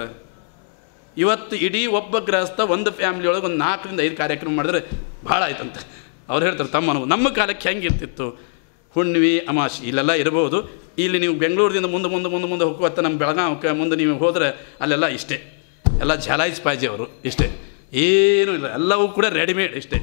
ಇವತ್ತು ಇಡೀ ಒಬ್ಬ ಗೃಹಸ್ಥ ಒಂದು ಫ್ಯಾಮಿಲಿ ಒಳಗೆ ಒಂದು ನಾಲ್ಕರಿಂದ ಐದು ಕಾರ್ಯಕ್ರಮ ಮಾಡಿದ್ರೆ ಭಾಳ ಆಯ್ತಂತೆ. ಅವ್ರು ಹೇಳ್ತಾರೆ, ತಮ್ಮನು, ನಮ್ಮ ಕಾಲಕ್ಕೆ ಹೆಂಗಿರ್ತಿತ್ತು? ಹುಣ್ಣಿಮೆ ಅಮಾಶಿ ಇಲ್ಲೆಲ್ಲ ಇರಬಹುದು ಇಲ್ಲಿ ನೀವು ಬೆಂಗಳೂರಿನಿಂದ ಮುಂದೆ ಮುಂದೆ ಮುಂದೆ ಮುಂದೆ ಹೋಗುವತ್ತ ನಮ್ಮ ಬೆಳಗಾವಕ್ಕೆ ಮುಂದೆ ನೀವು ಹೋದರೆ ಅಲ್ಲೆಲ್ಲ ಇಷ್ಟೇ. ಎಲ್ಲ ಝಲಾಯಿಸ್ ಪಾಯ್ಜಿ ಅವರು, ಇಷ್ಟೇ. ಏನೂ ಇಲ್ಲ, ಎಲ್ಲವೂ ಕೂಡ ರೆಡಿಮೇಡ್ ಇಷ್ಟೇ.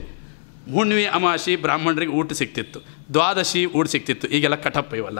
ಹುಣ್ಣಿಮೆ ಅಮಾಶಿ ಬ್ರಾಹ್ಮಣರಿಗೆ ಊಟ ಸಿಗ್ತಿತ್ತು. ದ್ವಾದಶಿ ಊಟ ಸಿಗ್ತಿತ್ತು. ಈಗೆಲ್ಲ ಕಟಪ್ಪ ಇವೆಲ್ಲ.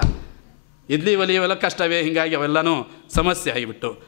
ಇಡ್ಲಿ, ಒಲಿ ಇವೆಲ್ಲ ಕಷ್ಟವೇ, ಹೀಗಾಗಿ ಅವೆಲ್ಲನೂ ಸಮಸ್ಯೆ ಆಗಿಬಿಟ್ಟು.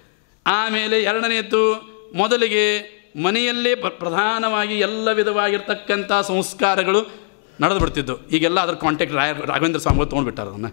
ಆಮೇಲೆ ಎರಡನೇದ್ದು ಮೊದಲಿಗೆ ಮನೆಯಲ್ಲೇ ಪ್ರ- ಪ್ರಧಾನವಾಗಿ ಎಲ್ಲ ವಿಧವಾಗಿರ್ತಕ್ಕಂಥ ಸಂಸ್ಕಾರಗಳು ನಡೆದು ಬಿಡ್ತಿದ್ದು. ಈಗೆಲ್ಲ ಅದ್ರ ಕಾಂಟ್ಯಾಕ್ಟ್ ರಾಯ ರಾಘವೇಂದ್ರ ಸ್ವಾಮಿಗಳು ತೊಗೊಂಡ್ಬಿಟ್ಟಾರೆ ಅದನ್ನು.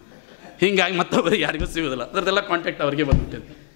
ಹೀಗಾಗಿ ಮತ್ತೊಬ್ಬರು ಯಾರಿಗೂ ಸಿಗೋದಿಲ್ಲ. ಅದರದ್ದೆಲ್ಲ ಕಾಂಟ್ಯಾಕ್ಟ್ ಅವರಿಗೆ ಬಂದ್ಬಿಟ್ಟಿದೆ.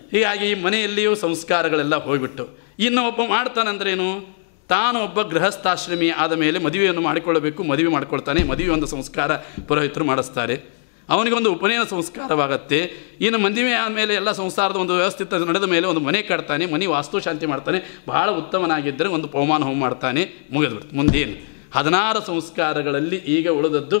ಹೀಗಾಗಿ ಈ ಮನೆಯಲ್ಲಿಯೂ ಸಂಸ್ಕಾರಗಳೆಲ್ಲ ಹೋಗಿಬಿಟ್ಟು. ಇನ್ನು ಒಬ್ಬ ಮಾಡ್ತಾನಂದ್ರೇನು ತಾನು ಒಬ್ಬ ಗೃಹಸ್ಥಾಶ್ರಮಿ ಆದ ಮೇಲೆ ಮದುವೆಯನ್ನು ಮಾಡಿಕೊಳ್ಳಬೇಕು, ಮದುವೆ ಮಾಡ್ಕೊಳ್ತಾನೆ, ಮದುವೆ ಒಂದು ಸಂಸ್ಕಾರ ಪುರೋಹಿತರು ಮಾಡಿಸ್ತಾರೆ. ಅವನಿಗೊಂದು ಉಪನಯನ ಸಂಸ್ಕಾರವಾಗತ್ತೆ. ಇನ್ನು ಮದುವೆ ಆದಮೇಲೆ ಎಲ್ಲ ಸಂಸಾರದ ಒಂದು ವ್ಯವಸ್ಥಿತ ನಡೆದ ಮೇಲೆ ಒಂದು ಮನೆ ಕಟ್ತಾನೆ, ಮನೆ ವಾಸ್ತು ಶಾಂತಿ ಮಾಡ್ತಾನೆ, ಬಹಳ ಉತ್ತಮನಾಗಿದ್ದರೆ ಒಂದು ಪವಮಾನ ಹೋಮ ಮಾಡ್ತಾನೆ, ಮುಗಿದ್ಬಿಡ್ತು. ಮುಂದೇನು? ಹದಿನಾರು ಸಂಸ್ಕಾರಗಳಲ್ಲಿ ಈಗ ಉಳಿದದ್ದು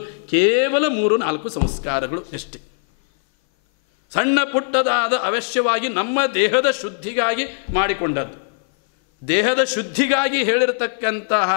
ಕೇವಲ ಮೂರು ನಾಲ್ಕು ಸಂಸ್ಕಾರಗಳು ಅಷ್ಟೇ. ಸಣ್ಣ ಪುಟ್ಟದಾದ ಅವಶ್ಯವಾಗಿ ನಮ್ಮ ದೇಹದ ಶುದ್ಧಿಗಾಗಿ ಮಾಡಿಕೊಂಡದ್ದು. ದೇಹದ ಶುದ್ಧಿಗಾಗಿ ಹೇಳಿರತಕ್ಕಂತಹ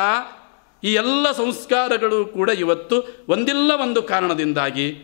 ಈ ಎಲ್ಲ ಸಂಸ್ಕಾರಗಳು ಕೂಡ ಇವತ್ತು ಒಂದಿಲ್ಲ ಒಂದು ಕಾರಣದಿಂದಾಗಿ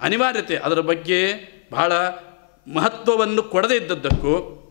ಅನಿವಾರ್ಯತೆ ಅದರ ಬಗ್ಗೆ ಬಹಳ ಮಹತ್ವವನ್ನು ಕೊಡದೇ ಇದ್ದದ್ದಕ್ಕೂ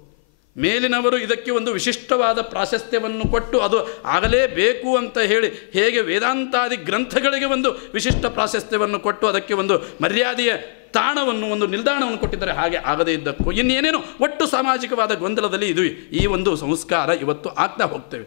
ಮೇಲಿನವರು ಇದಕ್ಕೆ ಒಂದು ವಿಶಿಷ್ಟವಾದ ಪ್ರಾಶಸ್ತ್ಯವನ್ನು ಕೊಟ್ಟು ಅದು ಆಗಲೇಬೇಕು ಅಂತ ಹೇಳಿ ಹೇಗೆ ವೇದಾಂತಾದಿ ಗ್ರಂಥಗಳಿಗೆ ಒಂದು ವಿಶಿಷ್ಟ ಪ್ರಾಶಸ್ತ್ಯವನ್ನು ಕೊಟ್ಟು ಅದಕ್ಕೆ ಒಂದು ಮರ್ಯಾದೆಯ ತಾಣವನ್ನು, ಒಂದು ನಿಲ್ದಾಣವನ್ನು ಕೊಟ್ಟಿದ್ದಾರೆ, ಹಾಗೆ ಆಗದೇ ಇದ್ದಕ್ಕೂ ಇನ್ನೇನೇನು ಒಟ್ಟು ಸಾಮಾಜಿಕವಾದ ಗೊಂದಲದಲ್ಲಿ ಇದು ಈ ಒಂದು ಸಂಸ್ಕಾರ ಇವತ್ತು ಆಗ್ತಾ ಹೋಗ್ತೇವೆ.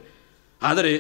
ಆದರೆ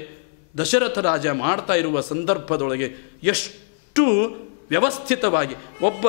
ದಶರಥ ರಾಜ ಮಾಡ್ತಾ ಇರುವ ಸಂದರ್ಭದೊಳಗೆ ಎಷ್ಟು ವ್ಯವಸ್ಥಿತವಾಗಿ, ಒಬ್ಬ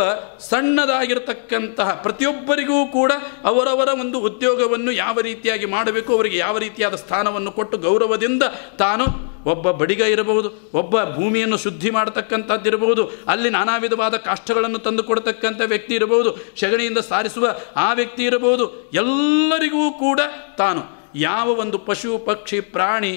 ಸಣ್ಣದಾಗಿರತಕ್ಕಂತಹ ಪ್ರತಿಯೊಬ್ಬರಿಗೂ ಕೂಡ ಅವರವರ ಒಂದು ಉದ್ಯೋಗವನ್ನು ಯಾವ ರೀತಿಯಾಗಿ ಮಾಡಬೇಕು, ಅವರಿಗೆ ಯಾವ ರೀತಿಯಾದ ಸ್ಥಾನವನ್ನು ಕೊಟ್ಟು ಗೌರವದಿಂದ ತಾನು ಒಬ್ಬ ಬಡಿಗ ಇರಬಹುದು, ಒಬ್ಬ ಭೂಮಿಯನ್ನು ಶುದ್ಧಿ ಮಾಡತಕ್ಕಂಥದ್ದಿರಬಹುದು ಅಲ್ಲಿ ನಾನಾ ವಿಧವಾದ ಕಾಷ್ಟಗಳನ್ನು ತಂದು ಕೊಡತಕ್ಕಂಥ ವ್ಯಕ್ತಿ ಇರಬಹುದು, ಸಗಣಿಯಿಂದ ಸಾರಿಸುವ ಆ ವ್ಯಕ್ತಿ ಇರಬಹುದು, ಎಲ್ಲರಿಗೂ ಕೂಡ ತಾನು ಯಾವ ಒಂದು ಪಶು, ಪಕ್ಷಿ, ಪ್ರಾಣಿ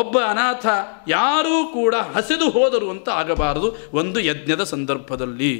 ಒಬ್ಬ ಅನಾಥ ಯಾರೂ ಕೂಡ ಹಸಿದು ಹೋದರು ಅಂತ ಆಗಬಾರದು ಒಂದು ಯಜ್ಞದ ಸಂದರ್ಭದಲ್ಲಿ.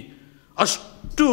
ಅಷ್ಟು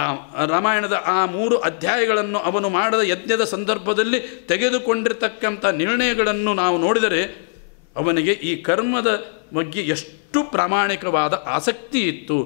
ಆ ರಾಮಾಯಣದ ಆ ಮೂರು ಅಧ್ಯಾಯಗಳನ್ನು ಅವನು ಮಾಡದ ಯಜ್ಞದ ಸಂದರ್ಭದಲ್ಲಿ ತೆಗೆದುಕೊಂಡಿರ್ತಕ್ಕಂಥ ನಿರ್ಣಯಗಳನ್ನು ನಾವು ನೋಡಿದರೆ ಅವನಿಗೆ ಈ ಕರ್ಮದ ಬಗ್ಗೆ ಎಷ್ಟು ಪ್ರಾಮಾಣಿಕವಾದ ಆಸಕ್ತಿ ಇತ್ತು.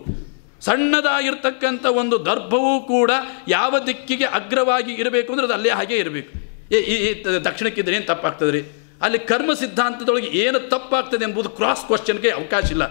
ಸಣ್ಣದಾಗಿರ್ತಕ್ಕಂಥ ಒಂದು ದರ್ಭವೂ ಕೂಡ ಯಾವ ದಿಕ್ಕಿಗೆ ಅಗ್ರವಾಗಿ ಇರಬೇಕು ಅಂದರೆ ಅದು ಅಲ್ಲೇ ಹಾಗೆ ಇರಬೇಕು. ಈ ದಕ್ಷಿಣಕ್ಕಿದ್ದರೆ ಏನು ತಪ್ಪಾಗ್ತದೆ ರೀ ಅಲ್ಲಿ ಕರ್ಮ ಸಿದ್ಧಾಂತದೊಳಗೆ ಏನು ತಪ್ಪಾಗ್ತದೆ ಎಂಬುದು ಕ್ರಾಸ್ ಕ್ವಶನ್ಗೆ ಅವಕಾಶ ಇಲ್ಲ.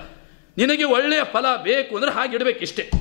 ನಿನಗೆ ಒಳ್ಳೆಯ ಫಲ ಬೇಕು ಅಂದರೆ ಹಾಗೆ ಇಡಬೇಕು ಇಷ್ಟೇ.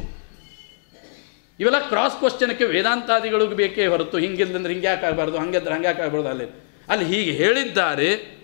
ಇವೆಲ್ಲ ಕ್ರಾಸ್ ಕ್ವಶನ್ಗೆ ವೇದಾಂತಾದಿಗಳಿಗೂ ಬೇಕೇ ಹೊರತು. ಹಿಂಗಿಲ್ಲಂದ್ರೆ ಹಿಂಗೆ ಯಾಕೆ ಆಗಬಾರ್ದು ಹಂಗೆ ಆಗಬಾರ್ದು ಅಲ್ಲಿ. ಅಲ್ಲಿ ಹೀಗೆ ಹೇಳಿದ್ದಾರೆ.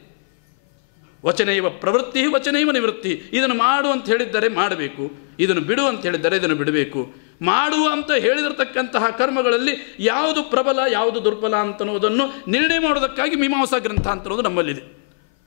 ವಚನೈವ ಪ್ರವೃತ್ತಿ, ವಚನೈವ ನಿವೃತ್ತಿ. ಇದನ್ನು ಮಾಡು ಅಂತ ಹೇಳಿದ್ದರೆ ಮಾಡಬೇಕು. ಇದನ್ನು ಬಿಡು ಅಂತ ಹೇಳಿದ್ದರೆ ಇದನ್ನು ಬಿಡಬೇಕು. ಮಾಡು ಅಂತ ಹೇಳಿದಿರತಕ್ಕಂತಹ ಕರ್ಮಗಳಲ್ಲಿ ಯಾವುದು ಪ್ರಬಲ, ಯಾವುದು ದುರ್ಬಲ ಅಂತನ್ನುವುದನ್ನು ನಿರ್ಣಯ ಮಾಡೋದಕ್ಕಾಗಿ ಮೀಮಾಂಸಾ ಗ್ರಂಥ ಅಂತನ್ನೋದು ನಮ್ಮಲ್ಲಿದೆ.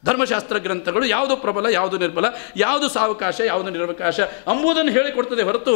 ಧರ್ಮಶಾಸ್ತ್ರ ಗ್ರಂಥಗಳು ಯಾವುದು ಪ್ರಬಲ, ಯಾವುದು ನಿರ್ಬಲ, ಯಾವುದು ಸಾವಕಾಶ, ಯಾವುದು ನಿರವಕಾಶ ಅಂಬುದನ್ನು ಹೇಳಿಕೊಡ್ತದೆ ಹೊರತು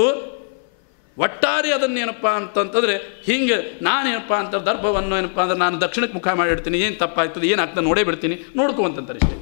ಒಟ್ಟಾರೆ ಅದನ್ನೇನಪ್ಪ ಅಂತಂತಂದರೆ ಹಿಂಗೆ ನಾನೇನಪ್ಪ ಅಂತ ದರ್ಭವನ್ನು ಏನಪ್ಪ ಅಂದ್ರೆ ನಾನು ದಕ್ಷಿಣಕ್ಕೆ ಮುಖ ಮಾಡಿಡ್ತೀನಿ ಏನು ತಪ್ಪಾಗ್ತದೆ ಏನಾಗ್ತದೆ ನೋಡೇ ಬಿಡ್ತೀನಿ, ನೋಡ್ಕೋ ಅಂತಂತಾರೆ ಇಷ್ಟೇ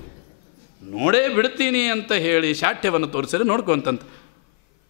ನೋಡೇ ಬಿಡ್ತೀನಿ ಅಂತ ಹೇಳಿ ಶಾಠ್ಯವನ್ನು ತೋರಿಸಿದ್ರೆ ನೋಡ್ಕೊಂತಂತ.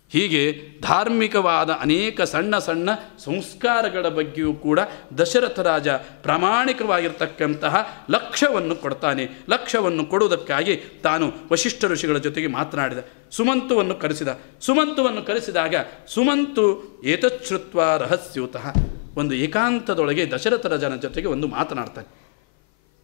ಹೀಗೆ ಧಾರ್ಮಿಕವಾದ ಅನೇಕ ಸಣ್ಣ ಸಣ್ಣ ಸಂಸ್ಕಾರಗಳ ಬಗ್ಗೆಯೂ ಕೂಡ ದಶರಥ ರಾಜ ಪ್ರಾಮಾಣಿಕವಾಗಿರ್ತಕ್ಕಂತಹ ಲಕ್ಷ್ಯವನ್ನು ಕೊಡ್ತಾನೆ. ಲಕ್ಷ್ಯವನ್ನು ಕೊಡುವುದಕ್ಕಾಗಿ ತಾನು ವಶಿಷ್ಠ ಋಷಿಗಳ ಜೊತೆಗೆ ಮಾತನಾಡಿದ. ಸುಮಂತುವನ್ನು ಕರೆಸಿದ. ಸುಮಂತುವನ್ನು ಕರೆಸಿದಾಗ ಸುಮಂತು ಏತಚ್ಛುತ್ವ ರಹಸ್ಯೂತಃ. ಒಂದು ಏಕಾಂತದೊಳಗೆ ದಶರಥ ರಾಜನ ಜೊತೆಗೆ ಒಂದು ಮಾತನಾಡ್ತಾನೆ.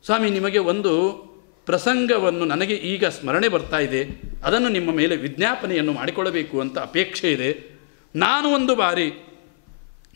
ಸ್ವಾಮಿ, ನಿಮಗೆ ಒಂದು ಪ್ರಸಂಗವನ್ನು ನನಗೆ ಈಗ ಸ್ಮರಣೆ ಬರ್ತಾ ಇದೆ. ಅದನ್ನು ನಿಮ್ಮ ಮೇಲೆ ವಿಜ್ಞಾಪನೆಯನ್ನು ಮಾಡಿಕೊಳ್ಳಬೇಕು ಅಂತ ಅಪೇಕ್ಷೆ ಇದೆ. ನಾನು ಒಂದು ಬಾರಿ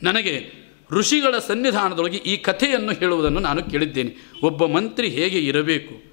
ನನಗೆ ಋಷಿಗಳ ಸನ್ನಿಧಾನದೊಳಗೆ ಈ ಕಥೆಯನ್ನು ಹೇಳುವುದನ್ನು ನಾನು ಕೇಳಿದ್ದೇನೆ. ಒಬ್ಬ ಮಂತ್ರಿ ಹೇಗೆ ಇರಬೇಕು?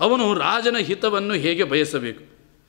ಅವನು ರಾಜನ ಹಿತವನ್ನು ಹೇಗೆ ಬಯಸಬೇಕು?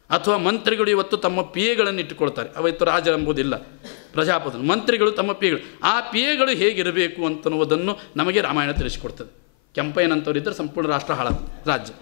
ಅಥವಾ ಮಂತ್ರಿಗಳು ಇವತ್ತು ತಮ್ಮ ಪಿಯೆಗಳನ್ನು ಇಟ್ಟುಕೊಳ್ತಾರೆ ಅವತ್ತು ರಾಜ ಎಂಬುದಿಲ್ಲ. ಪ್ರಜಾಪತಿ ಮಂತ್ರಿಗಳು ತಮ್ಮ ಪಿಯೆಗಳು. ಆ ಪಿಯೆಗಳು ಹೇಗಿರಬೇಕು ಅಂತನ್ನುವುದನ್ನು ನಮಗೆ ರಾಮಾಯಣ ತಿಳಿಸಿಕೊಡ್ತದೆ. ಕೆಂಪಯ್ಯನಂತವರಿದ್ದರೆ ಸಂಪೂರ್ಣ ರಾಷ್ಟ್ರ ಹಾಳ ರಾಜ್ಯ.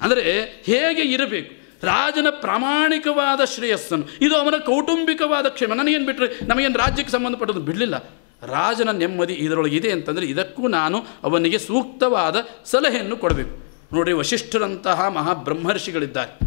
ಅಂದರೆ ಹೇಗೆ ಇರಬೇಕು? ರಾಜನ ಪ್ರಾಮಾಣಿಕವಾದ ಶ್ರೇಯಸ್ಸನ್ನು, ಇದು ಅವನ ಕೌಟುಂಬಿಕವಾದ ಕ್ಷೇಮ. ನನಗೇನು ಬಿಟ್ಟರೆ ನಮಗೇನು ರಾಜ್ಯಕ್ಕೆ ಸಂಬಂಧಪಟ್ಟದ್ದು ಬಿಡಲಿಲ್ಲ. ರಾಜನ ನೆಮ್ಮದಿ ಇದರೊಳಗೆ ಇದೆ ಅಂತಂದರೆ ಇದಕ್ಕೂ ನಾನು ಅವನಿಗೆ ಸೂಕ್ತವಾದ ಸಲಹೆಯನ್ನು ಕೊಡಬೇಕು. ನೋಡಿ ವಶಿಷ್ಠರಂತಹ ಮಹಾಬ್ರಹ್ಮರ್ಷಿಗಳಿದ್ದಾರೆ.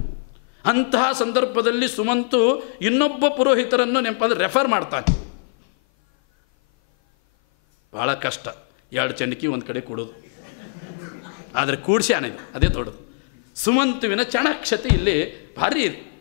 ಅಂತಹ ಸಂದರ್ಭದಲ್ಲಿ ಸುಮಂತು ಇನ್ನೊಬ್ಬ ಪುರೋಹಿತರನ್ನು ನೆನಪಂದ್ರೆ ರೆಫರ್ ಮಾಡ್ತಾನೆ. ಭಾಳ ಕಷ್ಟ. ಎರಡು ಚಂಡಿಕಿ ಒಂದು ಕಡೆ ಕೊಡೋದು. ಆದರೆ ಕೂಡಿಸಿ ಇದು ಅದೇ ದೊಡ್ಡದು. ಸುಮಂತುವಿನ ಚಣಾಕ್ಷತೆ ಇಲ್ಲಿ ಭಾರಿ ಇದೆ.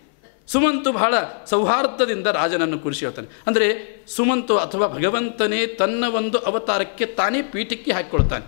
ಸುಮಂತು ಬಹಳ ಸೌಹಾರ್ದದಿಂದ ರಾಜನನ್ನು ಕೂರಿಸಿ ಹೇಳ್ತಾನೆ. ಅಂದರೆ ಸುಮಂತು ಅಥವಾ ಭಗವಂತನೇ ತನ್ನ ಒಂದು ಅವತಾರಕ್ಕೆ ತಾನೇ ಪೀಠಕ್ಕೆ ಹಾಕಿಕೊಳ್ತಾನೆ.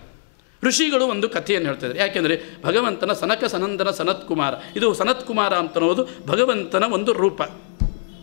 ಋಷಿಗಳು ಒಂದು ಕಥೆಯನ್ನು ಹೇಳ್ತಿದ್ದಾರೆ ಯಾಕೆಂದರೆ ಭಗವಂತನ ಸನಕ ಸನಂದನ ಸನತ್ಕುಮಾರ ಇದು ಸನತ್ಕುಮಾರ ಅಂತನೋದು ಭಗವಂತನ ಒಂದು ರೂಪ.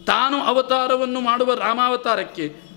ತಾನು ಅವತಾರವನ್ನು ಮಾಡುವ ರಾಮಾವತಾರಕ್ಕೆ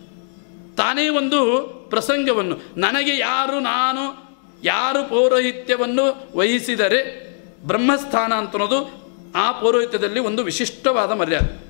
ತಾನೇ ಒಂದು ಪ್ರಸಂಗವನ್ನು. ನನಗೆ ಯಾರು, ನಾನು ಯಾರು ಪೌರೋಹಿತ್ಯವನ್ನು ವಹಿಸಿದರೆ ಬ್ರಹ್ಮಸ್ಥಾನ ಅಂತನ್ನೋದು ಆ ಪೌರೋಹಿತ್ಯದಲ್ಲಿ ಒಂದು ವಿಶಿಷ್ಟವಾದ ಮರ್ಯಾದೆ.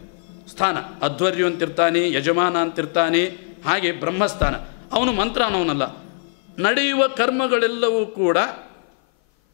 ಸ್ಥಾನ. ಅಧ್ವರ್ಯು ಅಂತಿರ್ತಾನೆ, ಯಜಮಾನ ಅಂತಿರ್ತಾನೆ, ಹಾಗೆ ಬ್ರಹ್ಮಸ್ಥಾನ. ಅವನು ಮಂತ್ರ ಅನ್ನೋನಲ್ಲ ನಡೆಯುವ ಕರ್ಮಗಳೆಲ್ಲವೂ ಕೂಡ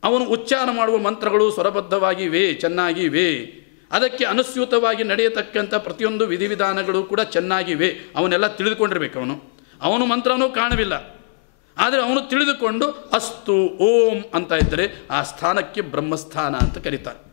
ಅವನು ಉಚ್ಚಾರ ಮಾಡುವ ಮಂತ್ರಗಳು ಸ್ವರಬದ್ಧವಾಗಿವೆ, ಚೆನ್ನಾಗಿವೆ. ಅದಕ್ಕೆ ಅನುಸ್ಯೂತವಾಗಿ ನಡೆಯತಕ್ಕಂಥ ಪ್ರತಿಯೊಂದು ವಿಧಿವಿಧಾನಗಳು ಕೂಡ ಚೆನ್ನಾಗಿವೆ. ಅವನ್ನೆಲ್ಲ ತಿಳಿದುಕೊಂಡಿರ್ಬೇಕು ಅವನು. ಅವನು ಮಂತ್ರನೂ ಕಾಣವಿಲ್ಲ. ಆದರೆ ಅವನು ತಿಳಿದುಕೊಂಡು ಅಸ್ತು ಓಂ ಅಂತ ಇದ್ದರೆ ಆ ಸ್ಥಾನಕ್ಕೆ ಬ್ರಹ್ಮಸ್ಥಾನ ಅಂತ ಕರೀತಾರೆ.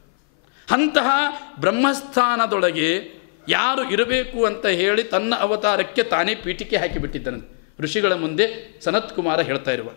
ಅಂತಹ ಬ್ರಹ್ಮಸ್ಥಾನದೊಳಗೆ ಯಾರು ಇರಬೇಕು ಅಂತ ಹೇಳಿ ತನ್ನ ಅವತಾರಕ್ಕೆ ತಾನೇ ಪೀಠಿಕೆ ಹಾಕಿಬಿಟ್ಟಿದ್ದಾನೆ ಋಷಿಗಳ ಮುಂದೆ ಸನತ್ಕುಮಾರ ಹೇಳ್ತಾ ಇರುವ.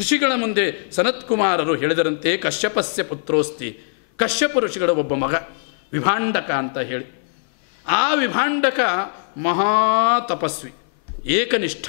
ಋಷಿಗಳ ಮುಂದೆ ಸನತ್ಕುಮಾರರು ಹೇಳಿದರಂತೆ ಕಶ್ಯಪಸ್ಯ ಪುತ್ರೋಸ್ತಿ. ಕಶ್ಯಪ ಋಷಿಗಳ ಒಬ್ಬ ಮಗ. ವಿಭಾಂಡಕ ಅಂತ ಹೇಳಿ. ಆ ವಿಭಾಂಡಕ ಮಹಾ ತಪಸ್ವಿ, ಏಕನಿಷ್ಠ.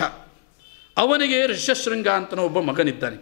ಅವನಿಗೆ ಋಷ್ಯಶೃಂಗ ಅಂತನೋ ಒಬ್ಬ ಮಗನಿದ್ದಾನೆ.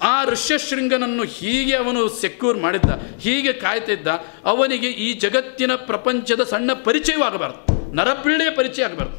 ಆ ಋಷ್ಯಶೃಂಗನನ್ನು ಹೀಗೆ ಅವನು ಸೆಕ್ಯೂರ್ ಮಾಡಿದ್ದ, ಹೀಗೆ ಕಾಯ್ತಿದ್ದ, ಅವನಿಗೆ ಈ ಜಗತ್ತಿನ ಪ್ರಪಂಚದ ಸಣ್ಣ ಪರಿಚಯವಾಗಬಾರ್ದು ನರಪಿಳ್ಳೆಯ ಪರಿಚಯ ಆಗಬಾರ್ದು.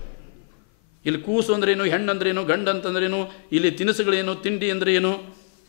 ಇಲ್ಲಿ ಕೂಸು ಅಂದ್ರೇನು ಹೆಣ್ಣು ಅಂದ್ರೇನು ಗಂಡು ಅಂತಂದ್ರೇನು ಇಲ್ಲಿ ತಿನಿಸುಗಳೇನು, ತಿಂಡಿ ಅಂದ್ರೆ ಏನು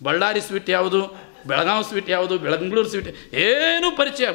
ಬಳ್ಳಾರಿ ಸ್ವೀಟ್ ಯಾವುದು ಬೆಳಗಾವಿ ಸ್ವೀಟ್ ಯಾವುದು? ಬೆಳಂಗಳೂರು ಸ್ವೀಟ್. ಏನೂ ಪರಿಚಯ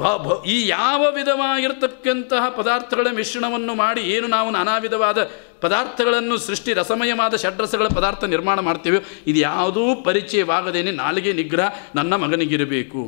ಬ ಈ ಯಾವ ವಿಧವಾಗಿರ್ತಕ್ಕಂತಹ ಪದಾರ್ಥಗಳ ಮಿಶ್ರಣವನ್ನು ಮಾಡಿ ಏನು ನಾವು ನಾನಾ ವಿಧವಾದ ಪದಾರ್ಥಗಳನ್ನು ಸೃಷ್ಟಿ ರಸಮಯವಾದ ಷಡ್ರಸಗಳ ಪದಾರ್ಥ ನಿರ್ಮಾಣ ಮಾಡ್ತೀವಿ, ಇದು ಯಾವುದೂ ಪರಿಚಯವಾಗದೇನೆ ನಾಲಿಗೆ ನಿಗ್ರಹ ನನ್ನ ಮಗನಿಗಿರಬೇಕು.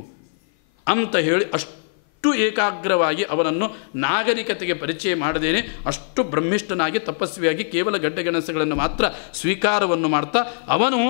ಅಂತ ಹೇಳಿ ಅಷ್ಟು ಏಕಾಗ್ರವಾಗಿ ಅವನನ್ನು ನಾಗರಿಕತೆಗೆ ಪರಿಚಯ ಮಾಡದೇನೆ ಅಷ್ಟು ಬ್ರಹ್ಮಿಷ್ಠನಾಗಿ ತಪಸ್ವಿಯಾಗಿ ಕೇವಲ ಗಡ್ಡೆಗೆಣಸುಗಳನ್ನು ಮಾತ್ರ ಸ್ವೀಕಾರವನ್ನು ಮಾಡ್ತಾ, ಅವನು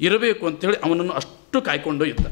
ಇರಬೇಕು ಅಂತೇಳಿ ಅವನನ್ನು ಅಷ್ಟು ಕಾಯ್ಕೊಂಡು ಇದ್ದ.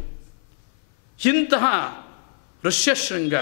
ಇಂತಹ ಋಷ್ಯಶೃಂಗ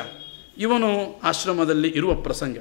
ಇವನು ಆಶ್ರಮದಲ್ಲಿ ಇರುವ ಪ್ರಸಂಗ.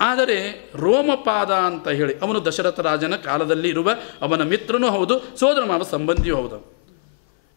ಆದರೆ ರೋಮಪಾದ ಅಂತ ಹೇಳಿ ಅವನು ದಶರಥ ರಾಜನ ಕಾಲದಲ್ಲಿ ಇರುವ ಅವನ ಮಿತ್ರನೂ ಹೌದು, ಸೋದರ ಮಾವ ಸಂಬಂಧಿಯೂ ಹೌದು.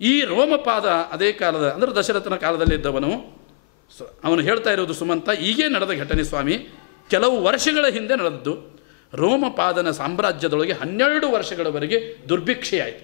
ಈ ರೋಮಪಾದ ಅದೇ ಕಾಲದ, ಅಂದರೆ ದಶರಥನ ಕಾಲದಲ್ಲಿದ್ದವನು ಅವನು ಹೇಳ್ತಾ ಇರೋದು ಸುಮಂತ ಈಗೇ ನಡೆದ ಘಟನೆ ಸ್ವಾಮಿ, ಕೆಲವು ವರ್ಷಗಳ ಹಿಂದೆ ನಡೆದದ್ದು. ರೋಮಪಾದನ ಸಾಮ್ರಾಜ್ಯದೊಳಗೆ ಹನ್ನೆರಡು ವರ್ಷಗಳವರೆಗೆ ದುರ್ಭಿಕ್ಷೆಯಾಯಿತು.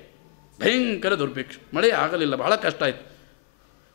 ಭಯಂಕರ ದುರ್ಭಿಕ್ಷೆ. ಮಳೆ ಆಗಲಿಲ್ಲ, ಬಹಳ ಕಷ್ಟ ಆಯಿತು.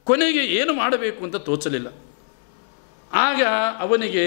ಕೊನೆಗೆ ಏನು ಮಾಡಬೇಕು ಅಂತ ತೋಚಲಿಲ್ಲ. ಆಗ ಅವನಿಗೆ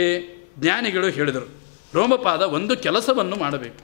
ಜ್ಞಾನಿಗಳು ಹೇಳಿದರು, ರೋಮಪಾದ ಒಂದು ಕೆಲಸವನ್ನು ಮಾಡಬೇಕು.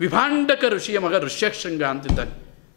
ವಿಭಾಂಡಕ ಋಷಿಯ ಮಗ ಋಷ್ಯಶೃಂಗ ಅಂತಿದ್ದಾನೆ.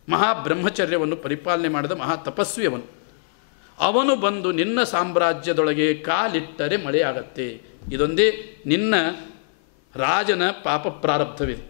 ಮಹಾಬ್ರಹ್ಮಚರ್ಯವನ್ನು ಪರಿಪಾಲನೆ ಮಾಡಿದ ಮಹಾ ತಪಸ್ವಿ ಅವನು ಅವನು ಬಂದು ನಿನ್ನ ಸಾಮ್ರಾಜ್ಯದೊಳಗೆ ಕಾಲಿಟ್ಟರೆ ಮಳೆಯಾಗತ್ತೆ ಇದೊಂದೇ ನಿನ್ನ ರಾಜನ ಪಾಪ ಪ್ರಾರಬ್ಧವಿದೆ.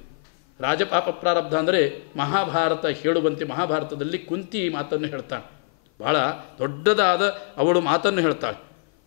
ರಾಜ ಪಾಪ ಪ್ರಾರಬ್ಧ ಅಂದರೆ ಮಹಾಭಾರತ ಹೇಳುವಂತೆ ಮಹಾಭಾರತದಲ್ಲಿ ಕುಂತಿ ಮಾತನ್ನು ಹೇಳ್ತಾಳೆ. ಬಹಳ ದೊಡ್ಡದಾದ ಅವಳು ಮಾತನ್ನು ಹೇಳ್ತಾಳೆ.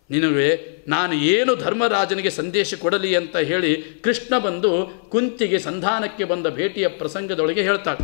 ನಿನವೇ ನಾನು ಏನು ಧರ್ಮರಾಜನಿಗೆ ಸಂದೇಶ ಕೊಡಲಿ ಅಂತ ಹೇಳಿ ಕೃಷ್ಣ ಬಂದು ಕುಂತಿಗೆ ಸಂಧಾನಕ್ಕೆ ಬಂದ ಭೇಟಿಯ ಪ್ರಸಂಗದೊಳಗೆ ಹೇಳ್ತಾಳೆ.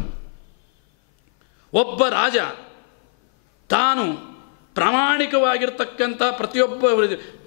ಒಬ್ಬ ರಾಜ ತಾನು ಪ್ರಾಮಾಣಿಕವಾಗಿರ್ತಕ್ಕಂಥ ಪ್ರತಿಯೊಬ್ಬ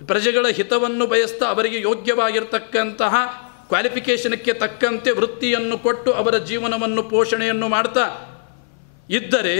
ಪ್ರಜೆಗಳ ಹಿತವನ್ನು ಬಯಸ್ತಾ ಅವರಿಗೆ ಯೋಗ್ಯವಾಗಿರ್ತಕ್ಕಂತಹ ಕ್ವಾಲಿಫಿಕೇಷನ್ಕ್ಕೆ ತಕ್ಕಂತೆ ವೃತ್ತಿಯನ್ನು ಕೊಟ್ಟು ಅವರ ಜೀವನವನ್ನು ಪೋಷಣೆಯನ್ನು ಮಾಡ್ತಾ ಇದ್ದರೆ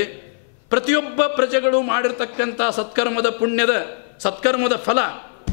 ಪ್ರತಿಯೊಬ್ಬ ಪ್ರಜೆಗಳು ಮಾಡಿರ್ತಕ್ಕಂಥ ಸತ್ಕರ್ಮದ ಪುಣ್ಯದ ಸತ್ಕರ್ಮದ ಫಲ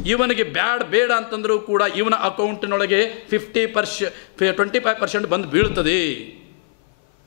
ಇವನಿಗೆ ಬ್ಯಾಡ್ ಬೇಡ ಅಂತಂದರೂ ಕೂಡ ಇವನ ಅಕೌಂಟಿನೊಳಗೆ fifty per twenty five percent ಬಂದು ಬೀಳ್ತದೆ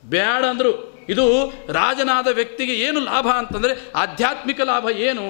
ಬ್ಯಾಡ ಅಂದರು ಇದು ರಾಜನಾದ ವ್ಯಕ್ತಿಗೆ ಏನು ಲಾಭ ಅಂತಂದರೆ ಆಧ್ಯಾತ್ಮಿಕ ಲಾಭ ಏನು?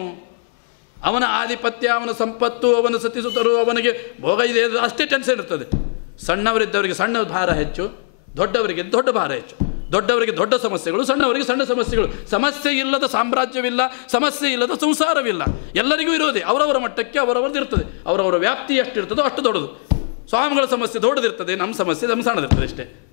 ಅವನ ಆಧಿಪತ್ಯ, ಅವನ ಸಂಪತ್ತು, ಅವನ ಸತಿಸುತ್ತರು ಅವನಿಗೆ ಭೋಗ ಇದೆ ಅಷ್ಟೇ ಟೆನ್ಷನ್ ಇರ್ತದೆ. ಸಣ್ಣವರಿದ್ದವರಿಗೆ ಸಣ್ಣ ಭಾರ ಹೆಚ್ಚು, ದೊಡ್ಡವರಿಗೆ ದೊಡ್ಡ ಭಾರ ಹೆಚ್ಚು. ದೊಡ್ಡವರಿಗೆ ದೊಡ್ಡ ಸಮಸ್ಯೆಗಳು, ಸಣ್ಣವರಿಗೆ ಸಣ್ಣ ಸಮಸ್ಯೆಗಳು. ಸಮಸ್ಯೆ ಇಲ್ಲದ ಸಾಮ್ರಾಜ್ಯವಿಲ್ಲ, ಸಮಸ್ಯೆ ಇಲ್ಲದ ಸಂಸಾರವಿಲ್ಲ. ಎಲ್ಲರಿಗೂ ಇರೋದೇ, ಅವರವರ ಮಟ್ಟಕ್ಕೆ ಅವರವರದ್ದು ಇರ್ತದೆ. ಅವರವರ ವ್ಯಾಪ್ತಿ ಎಷ್ಟು ಇರ್ತದೋ ಅಷ್ಟು ದೊಡ್ಡದು. ಸ್ವಾಮಿಗಳ ಸಮಸ್ಯೆ ದೊಡ್ಡದಿರ್ತದೆ, ನಮ್ಮ ಸಮಸ್ಯೆ ನಮ್ಮ ಸಣ್ಣದಿರ್ತದೆ ಅಷ್ಟೇ.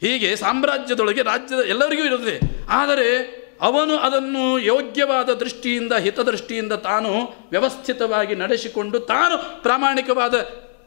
ಹೀಗೆ ಸಾಮ್ರಾಜ್ಯದೊಳಗೆ ರಾಜ್ಯದ ಎಲ್ಲರಿಗೂ ಇರುತ್ತದೆ ಆದರೆ ಅವನು ಅದನ್ನು ಯೋಗ್ಯವಾದ ದೃಷ್ಟಿಯಿಂದ, ಹಿತದೃಷ್ಟಿಯಿಂದ ತಾನು ವ್ಯವಸ್ಥಿತವಾಗಿ ನಡೆಸಿಕೊಂಡು ತಾನು ಪ್ರಾಮಾಣಿಕವಾದ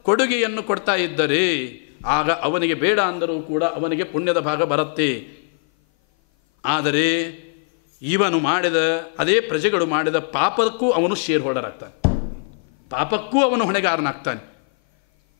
ಕೊಡುಗೆಯನ್ನು ಕೊಡ್ತಾ ಇದ್ದರೆ ಆಗ ಅವನಿಗೆ ಬೇಡ ಅಂದರೂ ಕೂಡ ಅವನಿಗೆ ಪುಣ್ಯದ ಭಾಗ ಬರುತ್ತೆ. ಆದರೆ ಇವನು ಮಾಡಿದ, ಅದೇ ಪ್ರಜೆಗಳು ಮಾಡಿದ ಪಾಪಕ್ಕೂ ಅವನು ಶೇರ್ ಹೋಲ್ಡರ್ ಆಗ್ತಾನೆ ಪಾಪಕ್ಕೂ ಅವನು ಹೊಣೆಗಾರನಾಗ್ತಾನೆ.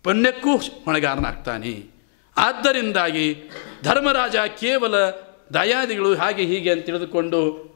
ಪುಣ್ಯಕ್ಕೂ ಹೊಣೆಗಾರನಾಗ್ತಾನೆ. ಆದ್ದರಿಂದಾಗಿ ಧರ್ಮರಾಜ ಕೇವಲ ದಯಾದಿಗಳು ಹಾಗೆ ಹೀಗೆ ಅಂತ ತಿಳಿದುಕೊಂಡು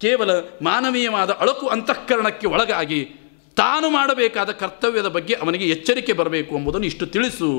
ಕೇವಲ ಮಾನವೀಯವಾದ ಅಳಕು ಅಂತಃಕರಣಕ್ಕೆ ಒಳಗಾಗಿ ತಾನು ಮಾಡಬೇಕಾದ ಕರ್ತವ್ಯದ ಬಗ್ಗೆ ಅವನಿಗೆ ಎಚ್ಚರಿಕೆ ಬರಬೇಕು ಎಂಬುದನ್ನು ಇಷ್ಟು ತಿಳಿಸು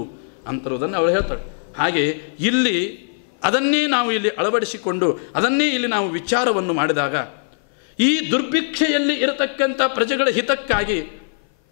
ಅಂತರುವುದನ್ನು ಅವಳು ಹೇಳ್ತಾಳೆ. ಹಾಗೆ ಇಲ್ಲಿ ಅದನ್ನೇ ನಾವು ಇಲ್ಲಿ ಅಳವಡಿಸಿಕೊಂಡು, ಅದನ್ನೇ ಇಲ್ಲಿ ನಾವು ವಿಚಾರವನ್ನು ಮಾಡಿದಾಗ, ಈ ದುರ್ಭಿಕ್ಷೆಯಲ್ಲಿ ಇರತಕ್ಕಂಥ ಪ್ರಜೆಗಳ ಹಿತಕ್ಕಾಗಿ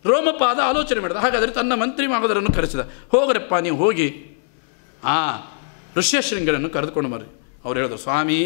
ರೋಮಪಾದ ಆಲೋಚನೆ ಮಾಡಿದ. ಹಾಗಾದರೆ ತನ್ನ ಮಂತ್ರಿ ಮಾಗದರನ್ನು ಕರೆಸಿದ. ಹೋಗ್ರಪ್ಪ, ನೀವು ಹೋಗಿ ಆ ಋಷ್ಯಶೃಂಗರನ್ನು ಕರೆದುಕೊಂಡು ಬರ್ರಿ. ಅವ್ರು ಹೇಳಿದ್ರು, ಸ್ವಾಮಿ,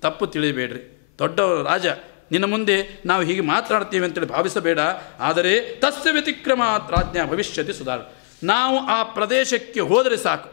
ತಪ್ಪು ತಿಳಿಬೇಡ್ರಿ ದೊಡ್ಡವರು ರಾಜ ನಿನ್ನ ಮುಂದೆ ನಾವು ಹೀಗೆ ಮಾತನಾಡ್ತೀವಿ ಅಂತೇಳಿ ಭಾವಿಸಬೇಡ. ಆದರೆ ತಸ್ಯ ವ್ಯತಿಕ್ರಮ ಪ್ರಾಜ್ಞಾ ಭವಿಷ್ಯತಿ ಸುಧಾರ. ನಾವು ಆ ಪ್ರದೇಶಕ್ಕೆ ಹೋದರೆ ಸಾಕು.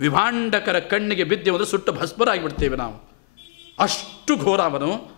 ವಿಭಾಂಡಕರ ಕಣ್ಣಿಗೆ ಬಿದ್ದೆವಂದ್ರೆ ಸುಟ್ಟು ಭಸ್ಮರಾಗಿಬಿಡ್ತೇವೆ ನಾವು. ಅಷ್ಟು ಘೋರ ಅವನು.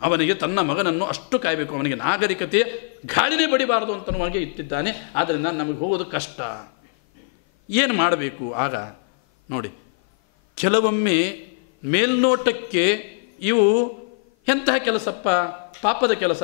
ಅವನಿಗೆ ತನ್ನ ಮಗನನ್ನು ಅಷ್ಟು ಕಾಯಬೇಕು. ಅವನಿಗೆ ನಾಗರಿಕತೆ ಗಾಳಿನೇ ಬಡಿಬಾರದು ಅಂತನುವಾಗಿ ಇಟ್ಟಿದ್ದಾನೆ. ಆದ್ದರಿಂದ ನಮಗೆ ಹೋಗೋದು ಕಷ್ಟ. ಏನು ಮಾಡಬೇಕು ಆಗ? ನೋಡಿ. ಕೆಲವೊಮ್ಮೆ ಮೇಲ್ನೋಟಕ್ಕೆ ಇವು ಎಂತಹ ಕೆಲಸಪ್ಪ? ಪಾಪದ ಕೆಲಸ?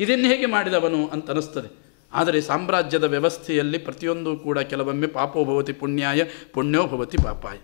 ಇದನ್ನು ಹೇಗೆ ಮಾಡಿದವನು ಅಂತ ಅನಿಸ್ತದೆ ಆದರೆ ಸಾಮ್ರಾಜ್ಯದ ವ್ಯವಸ್ಥೆಯಲ್ಲಿ ಪ್ರತಿಯೊಂದು ಕೂಡ ಕೆಲವೊಮ್ಮೆ ಪಾಪೋ ಭವತಿ ಪುಣ್ಯಾಯ, ಪುಣ್ಯೋ ಭವತಿ ಪಾಪಾಯ.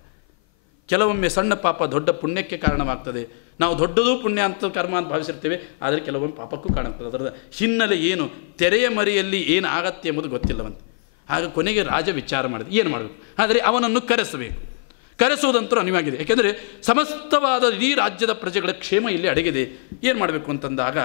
ಕೆಲವೊಮ್ಮೆ ಸಣ್ಣ ಪಾಪ ದೊಡ್ಡ ಪುಣ್ಯಕ್ಕೆ ಕಾರಣವಾಗ್ತದೆ. ನಾವು ದೊಡ್ಡದು ಪುಣ್ಯ ಅಂತ ಕರ್ಮ ಅಂತ ಭಾವಿಸಿರ್ತೇವೆ, ಆದರೆ ಕೆಲವೊಮ್ಮೆ ಪಾಪಕ್ಕೂ ಕಾಣುತ್ತದೆ ಅದರ ಹಿನ್ನೆಲೆ ಏನು? ತೆರೆಯ ಮರಿಯಲ್ಲಿ ಏನು ಆಗತ್ತೆ ಎಂಬುದು ಗೊತ್ತಿಲ್ಲವಂತೆ. ಆಗ ಕೊನೆಗೆ ರಾಜ ವಿಚಾರ ಮಾಡಿದೆ, ಏನು ಮಾಡಬೇಕು? ಆದರೆ ಅವನನ್ನು ಕರೆಸಬೇಕು. ಕರೆಸುವುದಂತೂ ಅನಿವಾಗಿದೆ ಯಾಕೆಂದರೆ ಸಮಸ್ತವಾದ ಇಡೀ ರಾಜ್ಯದ ಪ್ರಜೆಗಳ ಕ್ಷೇಮ ಇಲ್ಲಿ ಅಡಗಿದೆ. ಏನು ಮಾಡಬೇಕು ಅಂತಂದಾಗ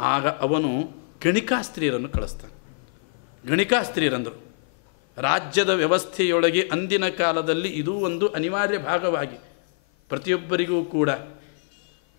ಆಗ ಅವನು ಗಣಿಕಾಸ್ತ್ರೀಯರನ್ನು ಕಳಿಸ್ತಾನೆ. ಗಣಿಕಾಸ್ತ್ರೀಯರಂದರು. ರಾಜ್ಯದ ವ್ಯವಸ್ಥೆಯೊಳಗೆ ಅಂದಿನ ಕಾಲದಲ್ಲಿ ಇದು ಒಂದು ಅನಿವಾರ್ಯ ಭಾಗವಾಗಿ ಪ್ರತಿಯೊಬ್ಬರಿಗೂ ಕೂಡ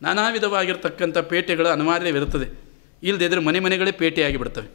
ನಾನಾ ವಿಧವಾಗಿರ್ತಕ್ಕಂಥ ಪೇಟೆಗಳು ಅನಿವಾರ್ಯವಿರುತ್ತದೆ. ಇಲ್ಲದೇ ಇದ್ದರೆ ಮನೆ ಮನೆಗಳೇ ಪೇಟೆಯಾಗಿ ಬಿಡ್ತವೆ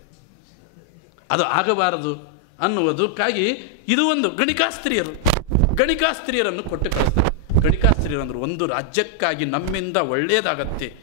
ಅದು ಆಗಬಾರದು ಅನ್ನುವುದಕ್ಕಾಗಿ ಇದು ಒಂದು ಗಣಿಕಾಸ್ತ್ರೀಯರು. ಗಣಿಕಾಸ್ತ್ರೀಯರನ್ನು ಕೊಟ್ಟು ಕಳಿಸ್ತಾರೆ. ಗಣಿಕಾಸ್ತ್ರೀಯರಂದರು ಒಂದು ರಾಜ್ಯಕ್ಕಾಗಿ ನಮ್ಮಿಂದ ಒಳ್ಳೆಯದಾಗತ್ತೆ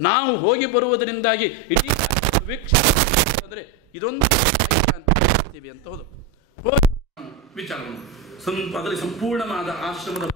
ನಾವು ಹೋಗಿ ಬರುವುದರಿಂದಾಗಿ ಇಡೀ ವೀಕ್ಷಣೆ ಅಂದರೆ ಇದೊಂದು ಅಂತ ಹೇಳ್ತೀವಿ ಅಂತ ಹೌದು. ವಿಚಾರವನ್ನು. ಅದರಲ್ಲಿ ಸಂಪೂರ್ಣವಾದ ಆಶ್ರಮದ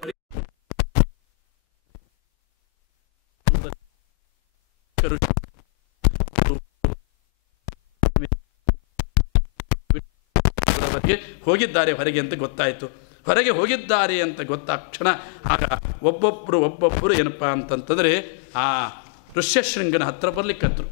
ಹೋಗಿದ್ದಾರೆ ಹೊರಗೆ ಅಂತ ಗೊತ್ತಾಯಿತು. ಹೊರಗೆ ಹೋಗಿದ್ದಾರೆ ಅಂತ ಗೊತ್ತಾಕ್ಷಣ ಆಗ ಒಬ್ಬೊಬ್ಬರು ಒಬ್ಬೊಬ್ಬರು ಏನಪ್ಪ ಅಂತಂತಂದರೆ ಆ ಋಷ್ಯಶೃಂಗನ ಹತ್ತಿರ ಬರ್ಲಿಕ್ಕಂತರು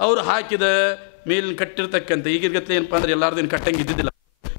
ಅವರು ಹಾಕಿದ ಮೇಲಿನ ಕಟ್ಟಿರ್ತಕ್ಕಂಥ ಈಗಿರ್ಗತ್ತೆ ಏನಪ್ಪ ಅಂದ್ರೆ ಎಲ್ಲಾರ್ದೇನು ಕಟ್ಟಂಗೆ ಇದ್ದಿದ್ದಿಲ್ಲ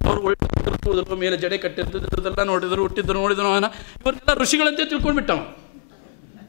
ಅವ್ರು ಒಳ್ಳೆ ಮೇಲೆ ಜಡೆ ಕಟ್ಟಿರ್ತಿದ್ದೆಲ್ಲ ನೋಡಿದ್ರು ಹುಟ್ಟಿದ್ರು ನೋಡಿದ್ರು ಅವನ ಇವರೆಲ್ಲ ಋಷಿಗಳಂತೆ ತಿಳ್ಕೊಂಡ್ಬಿಟ್ಟವ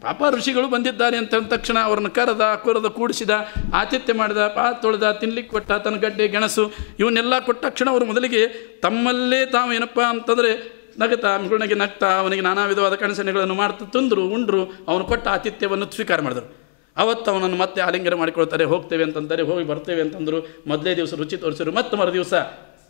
ಪಾಪ ಋಷಿಗಳು ಬಂದಿದ್ದಾರೆ ಅಂತ ಅಂದ ತಕ್ಷಣ ಅವ್ರನ್ನ ಕರೆದ, ಕುರದ, ಕೂಡಿಸಿದ, ಆತಿಥ್ಯ ಮಾಡಿದ, ಪಾ ತೊಳೆದ, ತಿನ್ಲಿಕ್ಕೆ ಕೊಟ್ಟ, ತನ್ನ ಗಡ್ಡೆ, ಗೆಣಸು, ಇವನ್ನೆಲ್ಲ ಕೊಟ್ಟ ತಕ್ಷಣ ಅವರು ಮೊದಲಿಗೆ ತಮ್ಮಲ್ಲೇ ತಾವು ಏನಪ್ಪ ಅಂತಂದರೆ ನಗತಾ ಮಗುಳಿಗೆ ನಗ್ತಾ, ಅವನಿಗೆ ನಾನಾ ವಿಧವಾದ ಕಣಸಣೆಗಳನ್ನು ಮಾಡ್ತಾ ತಂದರು, ಉಂಡ್ರು, ಅವನು ಕೊಟ್ಟ ಆತಿಥ್ಯವನ್ನು ಸ್ವೀಕಾರ ಮಾಡಿದರು. ಅವತ್ತು ಅವನನ್ನು ಮತ್ತೆ ಆಲಿಂಗನ ಮಾಡಿಕೊಳ್ತಾರೆ, ಹೋಗ್ತೇವೆ ಅಂತಂದರೆ ಹೋಗಿ ಬರ್ತೇವೆ ಅಂತಂದರು. ಮೊದಲೇ ದಿವಸ ರುಚಿ ತೋರಿಸಿದ್ರು ಮತ್ತೆ ಮರು ದಿವಸ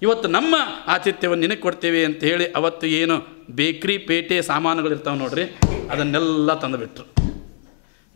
ಇವತ್ತು ನಮ್ಮ ಆತಿಥ್ಯವನ್ನು ನಿನಗೆ ಕೊಡ್ತೇವೆ ಅಂತ ಹೇಳಿ ಅವತ್ತು ಏನು ಬೇಕ್ರಿ, ಪೇಟೆ ಸಾಮಾನುಗಳಿರ್ತಾವೆ ನೋಡ್ರಿ, ಅದನ್ನೆಲ್ಲ ತಂದುಬಿಟ್ರು.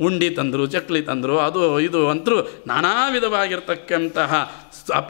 ಉಂಡಿ ತಂದರು, ಚಕ್ಲಿ ತಂದರು, ಅದು, ಇದು ಅಂತರೂ ನಾನಾ ವಿಧವಾಗಿರ್ತಕ್ಕಂತಹ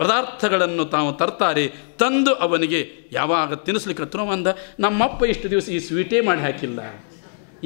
ಪದಾರ್ಥಗಳನ್ನು ತಾವು ತರ್ತಾರೆ, ತಂದು ಅವನಿಗೆ ಯಾವಾಗ ತಿನ್ನಿಸ್ಲಿಕ್ಕೆ ಹತ್ರ ಒಂದು ನಮ್ಮಪ್ಪ ಇಷ್ಟು ದಿವಸ ಈ ಸ್ವೀಟೇ ಮಾಡಿ ಹಾಕಿಲ್ಲ,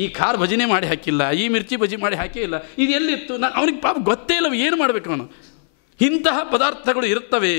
ಈ ಖಾರ ಭಜನೆ ಮಾಡಿ ಹಾಕಿಲ್ಲ, ಈ ಮಿರ್ಚಿ ಬಜಿ ಮಾಡಿ ಹಾಕೇ ಇಲ್ಲ, ಇದು ಎಲ್ಲಿತ್ತು? ನಾನು ಅವನಿಗೆ ಪಾಪ ಗೊತ್ತೇ ಇಲ್ಲ, ಏನು ಮಾಡಬೇಕು ಅವನು? ಇಂತಹ ಪದಾರ್ಥಗಳು ಇರ್ತವೆ.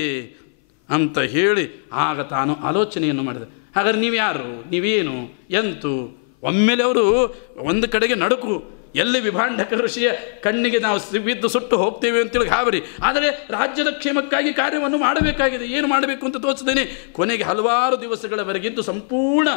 ಅಂತ ಹೇಳಿ ಆಗ ತಾನು ಆಲೋಚನೆಯನ್ನು ಮಾಡಿದೆ. ಹಾಗಾದ್ರೆ ನೀವು ಯಾರು? ನೀವೇನು? ಎಂತು? ಒಮ್ಮೆಲೆ ಅವರು ಒಂದು ಕಡೆಗೆ ನಡುಕು. ಎಲ್ಲಿ ವಿಭಾಂಡಕ ಋಷಿಯ ಕಣ್ಣಿಗೆ ನಾವು ಬಿದ್ದು ಸುಟ್ಟು ಹೋಗ್ತೇವೆ ಅಂತೇಳಿ ಗಾಬರಿ. ಆದರೆ ರಾಜ್ಯದ ಕ್ಷೇಮಕ್ಕಾಗಿ ಕಾರ್ಯವನ್ನು ಮಾಡಬೇಕಾಗಿದೆ. ಏನು ಮಾಡಬೇಕು ಅಂತ ತೋರಿಸಿದ್ದೇನೆ. ಕೊನೆಗೆ ಹಲವಾರು ದಿವಸಗಳವರೆಗಿದ್ದು ಸಂಪೂರ್ಣ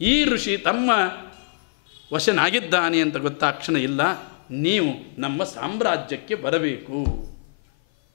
ಈ ಋಷಿ ತಮ್ಮ ವಶನಾಗಿದ್ದಾನೆ ಅಂತ ಗೊತ್ತಾಕ್ಷಣ ಇಲ್ಲ. ನೀವು ನಮ್ಮ ಸಾಮ್ರಾಜ್ಯಕ್ಕೆ ಬರಬೇಕು.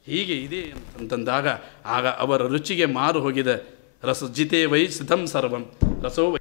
ಹೀಗೆ ಇದೆ ಅಂತಂದಾಗ ಆಗ ಅವರ ರುಚಿಗೆ ಮಾರು ಹೋಗಿದ ರಸ ಜಿತೆ ವೈ ಸಿದ್ಧಂ ಸರ್ವಂ. ರಸೋ ವೈ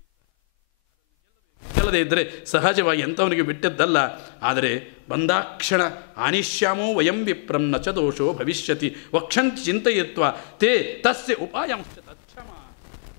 ಇದ್ದರೆ ಸಹಜವಾಗಿ ಎಂಥವನಿಗೆ ಬಿಟ್ಟಿದ್ದಲ್ಲ. ಆದರೆ ಬಂದಾಕ್ಷಣ ಆನಿಶ್ಯಾಮೋ ವಯಂ ವಿಪ್ರಂ ನ ಚ ದೋಷೋ ಭವಿಷ್ಯತಿ. ವಕ್ಷಂತ ಚಿಂತೆಯತ್ವ ತೇ ತಸ್ಯ ಉಪಾಯಾಂಶ ತಕ್ಷಮ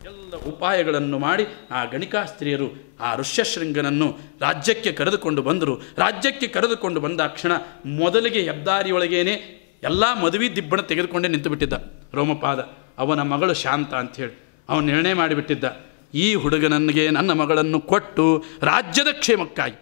ಎಲ್ಲ ಉಪಾಯಗಳನ್ನು ಮಾಡಿ ಆ ಗಣಿಕಾಸ್ತ್ರೀಯರು ಆ ಋಷ್ಯಶೃಂಗನನ್ನು ರಾಜ್ಯಕ್ಕೆ ಕರೆದುಕೊಂಡು ಬಂದರು. ರಾಜ್ಯಕ್ಕೆ ಕರೆದುಕೊಂಡು ಬಂದಾಕ್ಷಣ ಮೊದಲಿಗೆ ಹೆದ್ದಾರಿಯೊಳಗೇನೆ ಎಲ್ಲ ಮದುವೆ ದಿಬ್ಬಣ ತೆಗೆದುಕೊಂಡೇ ನಿಂತು ಬಿಟ್ಟಿದ್ದ ರೋಮಪಾದ. ಅವನ ಮಗಳು ಶಾಂತ ಅಂಥೇಳಿ ಅವನು ನಿರ್ಣಯ ಮಾಡಿಬಿಟ್ಟಿದ್ದ. ಈ ಹುಡುಗನನಿಗೆ ನನ್ನ ಮಗಳನ್ನು ಕೊಟ್ಟು ರಾಜ್ಯದ ಕ್ಷೇಮಕ್ಕಾಗಿ,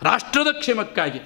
ರಾಷ್ಟ್ರದ ಕ್ಷೇಮಕ್ಕಾಗಿ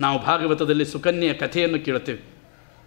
ನಾವು ಭಾಗವತದಲ್ಲಿ ಸುಕನ್ಯೆಯ ಕಥೆಯನ್ನು ಕೇಳುತ್ತೇವೆ.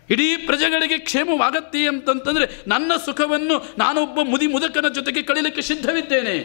ಇಡೀ ಪ್ರಜೆಗಳಿಗೆ ಕ್ಷೇಮವಾಗತ್ತೆ ಅಂತಂತಂದರೆ ನನ್ನ ಸುಖವನ್ನು ನಾನೊಬ್ಬ ಮುದಿ ಮುದಕನ ಜೊತೆಗೆ ಕಳೀಲಿಕ್ಕೆ ಸಿದ್ಧವಿದ್ದೇನೆ.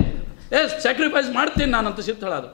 ಎಸ್ ಸ್ಯಾಕ್ರಿಫೈಸ್ ಮಾಡ್ತೇನೆ ನಾನಂತ ಸಿದ್ಧಳಾದ.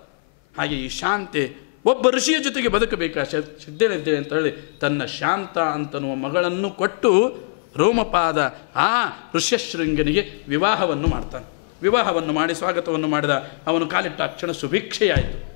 ಹಾಗೆ ಈ ಶಾಂತೆ ಒಬ್ಬ ಋಷಿಯ ಜೊತೆಗೆ ಬದುಕಬೇಕಾ? ಸಿದ್ದೇಳಿದ್ದೇವೆ ಅಂತ ಹೇಳಿ ತನ್ನ ಶಾಂತ ಅಂತನ್ನುವ ಮಗಳನ್ನು ಕೊಟ್ಟು ರೋಮಪಾದ ಆ ಋಷ್ಯಶೃಂಗನಿಗೆ ವಿವಾಹವನ್ನು ಮಾಡ್ತಾನೆ. ವಿವಾಹವನ್ನು ಮಾಡಿ, ಸ್ವಾಗತವನ್ನು ಮಾಡಿದ ಅವನು ಕಾಲಿಟ್ಟ ಅಕ್ಷಣ ಸುಭಿಕ್ಷೆಯಾಯಿತು.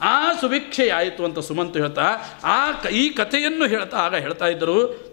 ಆ ಸುಭಿಕ್ಷೆಯಾಯಿತು ಅಂತ ಸುಮಂತು ಹೇಳ್ತಾ, ಆ ಕ- ಈ ಕಥೆಯನ್ನು ಹೇಳ್ತಾ, ಆಗ ಹೇಳ್ತಾ ಇದ್ದರು,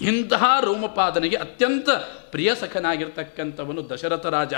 ಇಂತಹ ರೋಮಪಾದನಿಗೆ ಅತ್ಯಂತ ಪ್ರಿಯ ಸಖನಾಗಿರ್ತಕ್ಕಂಥವನು ದಶರಥ ರಾಜ.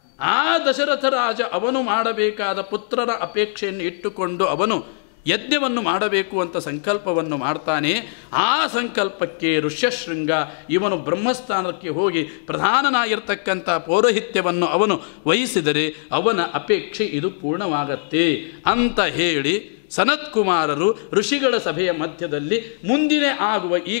ಆ ದಶರಥ ರಾಜ ಅವನು ಮಾಡಬೇಕಾದ ಪುತ್ರರ ಅಪೇಕ್ಷೆಯನ್ನು ಇಟ್ಟುಕೊಂಡು ಅವನು ಯಜ್ಞವನ್ನು ಮಾಡಬೇಕು ಅಂತ ಸಂಕಲ್ಪವನ್ನು ಮಾಡ್ತಾನೆ. ಆ ಸಂಕಲ್ಪಕ್ಕೆ ಋಷ್ಯಶೃಂಗ ಇವನು ಬ್ರಹ್ಮಸ್ಥಾನಕ್ಕೆ ಹೋಗಿ ಪ್ರಧಾನನಾಗಿರ್ತಕ್ಕಂಥ ಪೌರೋಹಿತ್ಯವನ್ನು ಅವನು ವಹಿಸಿದರೆ ಅವನ ಅಪೇಕ್ಷೆ ಇದು ಪೂರ್ಣವಾಗತ್ತೆ ಅಂತ ಹೇಳಿ ಸನತ್ಕುಮಾರರು ಋಷಿಗಳ ಸಭೆಯ ಮಧ್ಯದಲ್ಲಿ ಮುಂದಿನ ಆಗುವ ಈ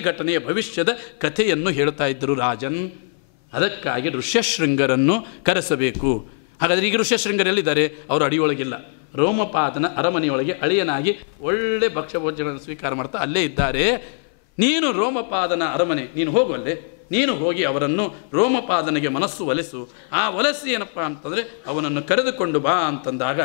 ಘಟನೆಯ ಭವಿಷ್ಯದ ಕಥೆಯನ್ನು ಹೇಳ್ತಾ ಇದ್ದರು ರಾಜನ್. ಅದಕ್ಕಾಗಿ ಋಷ್ಯಶೃಂಗರನ್ನು ಕರೆಸಬೇಕು. ಹಾಗಾದರೆ ಈಗ ಋಷ್ಯಶೃಂಗರಲ್ಲಿದ್ದಾರೆ ಅವರು ಅಡಿಯೊಳಗಿಲ್ಲ. ರೋಮಪಾದನ ಅರಮನೆಯೊಳಗೆ ಅಳಿಯನಾಗಿ ಒಳ್ಳೆ ಭಕ್ಷ್ಯಭೋಜನಗಳನ್ನು ಸ್ವೀಕಾರ ಮಾಡ್ತಾ ಅಲ್ಲೇ ಇದ್ದಾರೆ. ನೀನು ರೋಮಪಾದನ ಅರಮನೆ, ನೀನು ಹೋಗುವಲ್ಲೇ ನೀನು ಹೋಗಿ ಅವರನ್ನು ರೋಮಪಾದನಿಗೆ ಮನಸ್ಸು ಒಲಿಸು. ಆ ಒಲಸಿ ಏನಪ್ಪ ಅಂತಂದರೆ ಅವನನ್ನು ಕರೆದುಕೊಂಡು ಬಾ ಅಂತಂದಾಗ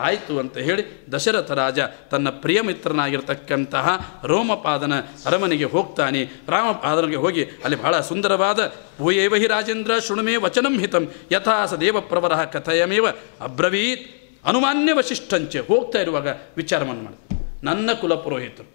ಆಯಿತು ಅಂತ ಹೇಳಿ ದಶರಥ ರಾಜ ತನ್ನ ಪ್ರಿಯ ಮಿತ್ರನಾಗಿರ್ತಕ್ಕಂತಹ ರೋಮಪಾದನ ಅರಮನೆಗೆ ಹೋಗ್ತಾನೆ. ರಾಮಪಾದನಿಗೆ ಹೋಗಿ ಅಲ್ಲಿ ಬಹಳ ಸುಂದರವಾದ ಭೂಯೇವ ಹಿ ರಾಜೇಂದ್ರ, ಶೃಣುಮೇ ವಚನಂ ಹಿತಂ, ಯಥಾ ಸ ದೇವಪ್ರವರ ಕಥಯಮೇವ, ಅಬ್ರವೀತ್, ಅನುಮಾನ್ಯ ವಶಿಷ್ಠಂಚೆ ಹೋಗ್ತಾ ಇರುವಾಗ ವಿಚಾರವನ್ನು ಮಾಡಿ. ನನ್ನ ಕುಲಪುರೋಹಿತರು,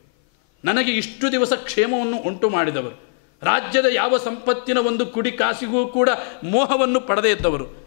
ನನಗೆ ಇಷ್ಟು ದಿವಸ ಕ್ಷೇಮವನ್ನು ಉಂಟು ಮಾಡಿದವರು, ರಾಜ್ಯದ ಯಾವ ಸಂಪತ್ತಿನ ಒಂದು ಕುಡಿ ಕಾಸಿಗೂ ಕೂಡ ಮೋಹವನ್ನು ಪಡೆದೇ ಇದ್ದವರು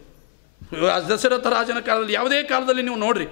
ದಶರಥ ರಾಜನ ಕಾಲದಲ್ಲಿ, ಯಾವುದೇ ಕಾಲದಲ್ಲಿ ನೀವು ನೋಡ್ರಿ,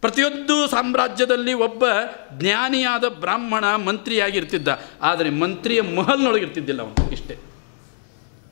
ಪ್ರತಿಯೊಂದು ಸಾಮ್ರಾಜ್ಯದಲ್ಲಿ ಒಬ್ಬ ಜ್ಞಾನಿಯಾದ ಬ್ರಾಹ್ಮಣ ಮಂತ್ರಿಯಾಗಿರ್ತಿದ್ದ. ಆದರೆ ಮಂತ್ರಿಯ ಮಹಲ್ನೊಳಗೆ ಇರ್ತಿದ್ದಿಲ್ಲ ಅವನು, ಇಷ್ಟೇ.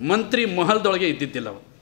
ಮಂತ್ರಿ ಮಹಲ್ದೊಳಗೆ ಇದ್ದಿದ್ದಿಲ್ಲ ಅವನು.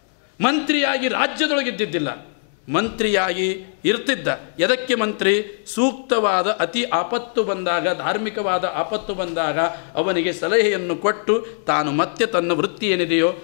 ಮಂತ್ರಿಯಾಗಿ ರಾಜ್ಯದೊಳಗೆ ಇದ್ದಿದ್ದಿಲ್ಲ. ಮಂತ್ರಿಯಾಗಿ ಇರ್ತಿದ್ದ. ಎದಕ್ಕೆ ಮಂತ್ರಿ? ಸೂಕ್ತವಾದ ಅತಿ ಆಪತ್ತು ಬಂದಾಗ, ಧಾರ್ಮಿಕವಾದ ಆಪತ್ತು ಬಂದಾಗ ಅವನಿಗೆ ಸಲಹೆಯನ್ನು ಕೊಟ್ಟು, ತಾನು ಮತ್ತೆ ತನ್ನ ವೃತ್ತಿ ಏನಿದೆಯೋ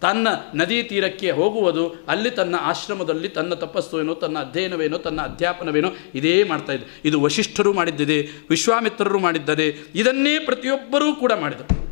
ತನ್ನ ನದಿ ತೀರಕ್ಕೆ ಹೋಗುವುದು, ಅಲ್ಲಿ ತನ್ನ ಆಶ್ರಮದಲ್ಲಿ ತನ್ನ ತಪಸ್ಸು ಏನೋ ತನ್ನ ಅಧ್ಯಯನವೇನೋ, ತನ್ನ ಅಧ್ಯಾಪನವೇನೋ ಇದೇ ಮಾಡ್ತಾ ಇದ್ದ. ಇದು ವಶಿಷ್ಠರು ಮಾಡಿದ್ದಿದೆ, ವಿಶ್ವಾಮಿತ್ರರು ಮಾಡಿದ್ದಾರೆ ಇದನ್ನೇ ಪ್ರತಿಯೊಬ್ಬರೂ ಕೂಡ ಮಾಡಿದರು.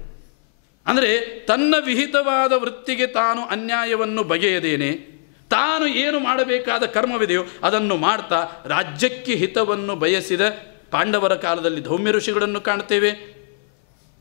ಅಂದರೆ ತನ್ನ ವಿಹಿತವಾದ ವೃತ್ತಿಗೆ ತಾನು ಅನ್ಯಾಯವನ್ನು ಬಗೆಯದೇನೆ, ತಾನು ಏನು ಮಾಡಬೇಕಾದ ಕರ್ಮವಿದೆಯೋ ಅದನ್ನು ಮಾಡ್ತಾ ರಾಜ್ಯಕ್ಕೆ ಹಿತವನ್ನು ಬಯಸಿದ ಪಾಂಡವರ ಕಾಲದಲ್ಲಿ ಧೌಮ್ಯ ಋಷಿಗಳನ್ನು ಕಾಣ್ತೇವೆ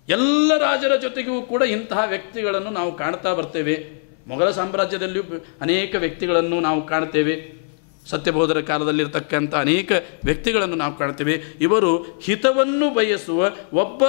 ಎಲ್ಲ ರಾಜರ ಜೊತೆಗೂ ಕೂಡ ಇಂತಹ ವ್ಯಕ್ತಿಗಳನ್ನು ನಾವು ಕಾಣ್ತಾ ಬರ್ತೇವೆ. ಮೊಘಲ ಸಾಮ್ರಾಜ್ಯದಲ್ಲಿಯೂ ಅನೇಕ ವ್ಯಕ್ತಿಗಳನ್ನು ನಾವು ಕಾಣ್ತೇವೆ. ಸತ್ಯಬೋಧರ ಕಾಲದಲ್ಲಿರತಕ್ಕಂಥ ಅನೇಕ ವ್ಯಕ್ತಿಗಳನ್ನು ನಾವು ಕಾಣ್ತೇವೆ. ಇವರು ಹಿತವನ್ನು ಬಯಸುವ ಒಬ್ಬ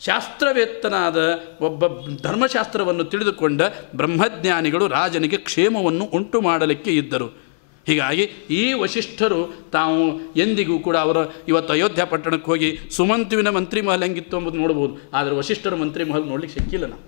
ಶಾಸ್ತ್ರವೇತ್ತನಾದ, ಒಬ್ಬ ಧರ್ಮಶಾಸ್ತ್ರವನ್ನು ತಿಳಿದುಕೊಂಡ ಬ್ರಹ್ಮಜ್ಞಾನಿಗಳು ರಾಜನಿಗೆ ಕ್ಷೇಮವನ್ನು ಉಂಟು ಮಾಡಲಿಕ್ಕೆ ಇದ್ದರು. ಹೀಗಾಗಿ ಈ ವಶಿಷ್ಠರು ತಾವು ಎಂದಿಗೂ ಕೂಡ ಅವರ ಇವತ್ತು ಅಯೋಧ್ಯ ಪಟ್ಟಣಕ್ಕೆ ಹೋಗಿ ಸುಮಂತುವಿನ ಮಂತ್ರಿ ಮಹಲ್ ಹೆಂಗಿತ್ತು ಅಂಬುದು ನೋಡ್ಬೋದು. ಆದರೆ ವಶಿಷ್ಠರ ಮಂತ್ರಿ ಮಹಲ್ ನೋಡ್ಲಿಕ್ಕೆ ಸಿಕ್ಕಿಲ್ಲ ನಾವು.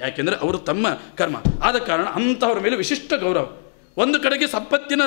ಯಾಕೆಂದರೆ ಅವರು ತಮ್ಮ ಕರ್ಮ. ಆದ ಕಾರಣ ಅಂಥವ್ರ ಮೇಲೆ ವಿಶಿಷ್ಟ ಗೌರವ. ಒಂದು ಕಡೆಗೆ ಸಂಪತ್ತಿನ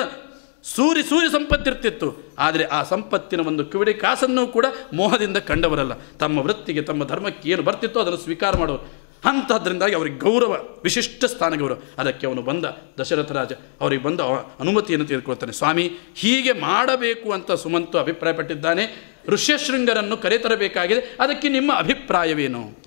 ಸೂರಿ ಸೂರಿ ಸಂಪತ್ತಿರ್ತಿತ್ತು. ಆದರೆ ಆ ಸಂಪತ್ತಿನ ಒಂದು ಕಿವಿಡಿ ಕಾಸನ್ನು ಕೂಡ ಮೋಹದಿಂದ ಕಂಡವರಲ್ಲ. ತಮ್ಮ ವೃತ್ತಿಗೆ, ತಮ್ಮ ಧರ್ಮಕ್ಕೆ ಏನು ಬರ್ತಿತ್ತೋ ಅದನ್ನು ಸ್ವೀಕಾರ ಮಾಡೋರು. ಅಂಥದ್ರಿಂದಾಗಿ ಅವರಿಗೆ ಗೌರವ, ವಿಶಿಷ್ಟ ಸ್ಥಾನ ಗೌರವ. ಅದಕ್ಕೆ ಅವನು ಬಂದ ದಶರಥ ರಾಜ, ಅವರಿಗೆ ಬಂದ ಅನುಮತಿಯನ್ನು ತೆಗೆದುಕೊಳ್ತಾನೆ. ಸ್ವಾಮಿ, ಹೀಗೆ ಮಾಡಬೇಕು ಅಂತ ಸುಮಂತು ಅಭಿಪ್ರಾಯಪಟ್ಟಿದ್ದಾನೆ. ಋಷ್ಯಶೃಂಗರನ್ನು ಕರೆತರಬೇಕಾಗಿದೆ. ಅದಕ್ಕೆ ನಿಮ್ಮ ಅಭಿಪ್ರಾಯವೇನು?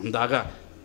ಅಂದಾಗ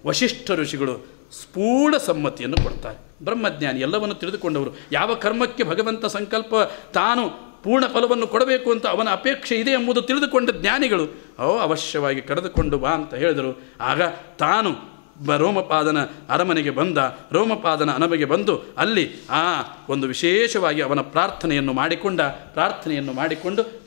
ವಶಿಷ್ಠ ಋಷಿಗಳು ಸ್ಫೂರ್ಣ ಸಮ್ಮತಿಯನ್ನು ಕೊಡ್ತಾರೆ. ಬ್ರಹ್ಮಜ್ಞಾನಿ ಎಲ್ಲವನ್ನು ತಿಳಿದುಕೊಂಡವರು. ಯಾವ ಕರ್ಮಕ್ಕೆ ಭಗವಂತ ಸಂಕಲ್ಪ ತಾನು ಪೂರ್ಣ ಫಲವನ್ನು ಕೊಡಬೇಕು ಅಂತ ಅವನ ಅಪೇಕ್ಷೆ ಇದೆ ಎಂಬುದು ತಿಳಿದುಕೊಂಡ ಜ್ಞಾನಿಗಳು, ಓ, ಅವಶ್ಯವಾಗಿ ಕರೆದುಕೊಂಡು ಬಾ ಅಂತ ಹೇಳಿದರು. ಆಗ ತಾನು ರೋಮಪಾದನ ಅರಮನೆಗೆ ಬಂದ, ರೋಮಪಾದನ ಅನಮಗೆ ಬಂದು ಅಲ್ಲಿ ಆ ಒಂದು ವಿಶೇಷವಾಗಿ ಅವನ ಪ್ರಾರ್ಥನೆಯನ್ನು ಮಾಡಿಕೊಂಡ, ಪ್ರಾರ್ಥನೆಯನ್ನು ಮಾಡಿಕೊಂಡು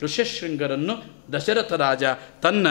ಋಷ್ಯಶೃಂಗರನ್ನು ದಶರಥ ರಾಜ ತನ್ನ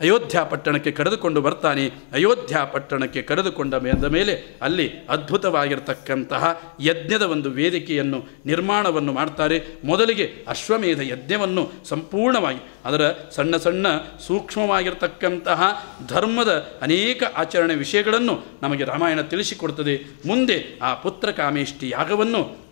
ಅಯೋಧ್ಯ ಪಟ್ಟಣಕ್ಕೆ ಕರೆದುಕೊಂಡು ಬರ್ತಾನೆ, ಅಯೋಧ್ಯ ಪಟ್ಟಣಕ್ಕೆ ಕರೆದುಕೊಂಡ ಮೇದ ಮೇಲೆ ಅಲ್ಲಿ ಅದ್ಭುತವಾಗಿರ್ತಕ್ಕಂತಹ ಯಜ್ಞದ ಒಂದು ವೇದಿಕೆಯನ್ನು, ನಿರ್ಮಾಣವನ್ನು ಮಾಡ್ತಾರೆ. ಮೊದಲಿಗೆ ಅಶ್ವಮೇಧ ಯಜ್ಞವನ್ನು ಸಂಪೂರ್ಣವಾಗಿ, ಅದರ ಸಣ್ಣ ಸಣ್ಣ ಸೂಕ್ಷ್ಮವಾಗಿರ್ತಕ್ಕಂತಹ ಧರ್ಮದ ಅನೇಕ ಆಚರಣೆ ವಿಷಯಗಳನ್ನು ನಮಗೆ ರಾಮಾಯಣ ತಿಳಿಸಿಕೊಡ್ತದೆ. ಮುಂದೆ ಆ ಪುತ್ರ ಕಾಮೇಷ್ಟಿ ಯಾಗವನ್ನು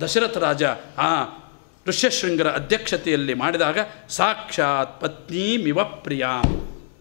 ದಶರಥ ರಾಜ ಆ ಋಷ್ಯಶೃಂಗರ ಅಧ್ಯಕ್ಷತೆಯಲ್ಲಿ ಮಾಡಿದಾಗ ಸಾಕ್ಷಾತ್ ಪತ್ನೀಮಿವ ಪ್ರಿಯ.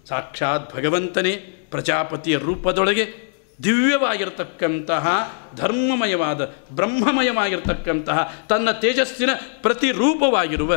ಸಾಕ್ಷಾತ್ ಭಗವಂತನೇ ಪ್ರಜಾಪತಿಯ ರೂಪದೊಳಗೆ ದಿವ್ಯವಾಗಿರತಕ್ಕಂತಹ ಧರ್ಮಮಯವಾದ, ಬ್ರಹ್ಮಮಯವಾಗಿರ್ತಕ್ಕಂತಹ ತನ್ನ ತೇಜಸ್ಸಿನ ಪ್ರತಿರೂಪವಾಗಿರುವ.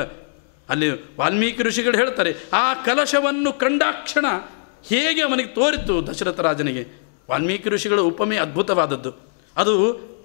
ಅಲ್ಲಿ ವಾಲ್ಮೀಕಿ ಋಷಿಗಳು ಹೇಳ್ತಾರೆ, ಆ ಕಲಶವನ್ನು ಕಂಡಾಕ್ಷಣ ಹೇಗೆ ಅವನಿಗೆ ತೋರಿತು ದಶರಥ ರಾಜನಿಗೆ? ವಾಲ್ಮೀಕಿ ಋಷಿಗಳ ಉಪಮೆ ಅದ್ಭುತವಾದದ್ದು. ಅದು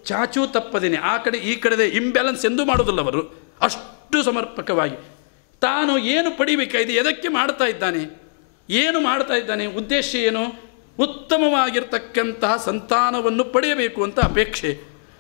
ಚಾಚೂ ತಪ್ಪದೇನೆ, ಆ ಕಡೆ ಈ ಕಡೆದೇ ಇಂಬ್ಯಾಲೆನ್ಸ್ ಎಂದೂ ಮಾಡೋದಿಲ್ಲ ಅವರು. ಅಷ್ಟು ಸಮರ್ಪಕವಾಗಿ. ತಾನು ಏನು ಪಡಿಬೇಕಾಗಿದೆ ಎದಕ್ಕೆ ಮಾಡ್ತಾ ಇದ್ದಾನೆ, ಏನು ಮಾಡ್ತಾ ಇದ್ದಾನೆ, ಉದ್ದೇಶ ಏನು? ಉತ್ತಮವಾಗಿರ್ತಕ್ಕಂತಹ ಸಂತಾನವನ್ನು ಪಡೆಯಬೇಕು ಅಂತ ಅಪೇಕ್ಷೆ.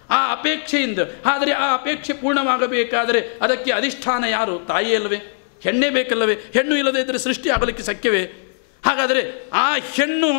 ಆ ಅಪೇಕ್ಷೆಯಿಂದ, ಆದರೆ ಆ ಅಪೇಕ್ಷೆ ಪೂರ್ಣವಾಗಬೇಕಾದರೆ ಅದಕ್ಕೆ ಅಧಿಷ್ಠಾನ ಯಾರು? ತಾಯಿ ಅಲ್ಲವೇ ಹೆಣ್ಣೇ ಬೇಕಲ್ಲವೇ? ಹೆಣ್ಣು ಇಲ್ಲದೇ ಇದ್ದರೆ ಸೃಷ್ಟಿ ಆಗಲಿಕ್ಕೆ ಸಖ್ಯವೇ ಹಾಗಾದರೆ ಆ ಹೆಣ್ಣು,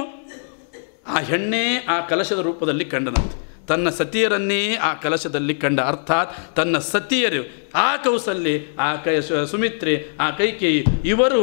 ಆ ಹೆಣ್ಣೇ ಆ ಕಲಶದ ರೂಪದಲ್ಲಿ ಕಂಡನಂತೆ. ತನ್ನ ಸತಿಯರನ್ನೇ ಆ ಕಲಶದಲ್ಲಿ ಕಂಡ. ಅರ್ಥಾತ್ ತನ್ನ ಸತಿಯರು, ಆ ಕೌಸಲ್ಲಿ ಆ ಕೈ ಸುಮಿತ್ರೆ, ಆ ಕೈಕೇಯಿ, ಇವರು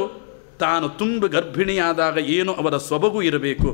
ತಾನು ತುಂಬ ಗರ್ಭಿಣಿಯಾದಾಗ ಏನು ಅವರ ಸೊಬಗು ಇರಬೇಕು,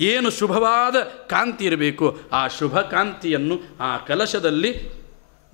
ಏನು ಶುಭವಾದ ಕಾಂತಿ ಇರಬೇಕು, ಆ ಶುಭ ಕಾಂತಿಯನ್ನು ಆ ಕಲಶದಲ್ಲಿ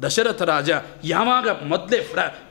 ದಶರಥ ರಾಜ ಯಾವಾಗ ಮೊದಲೇ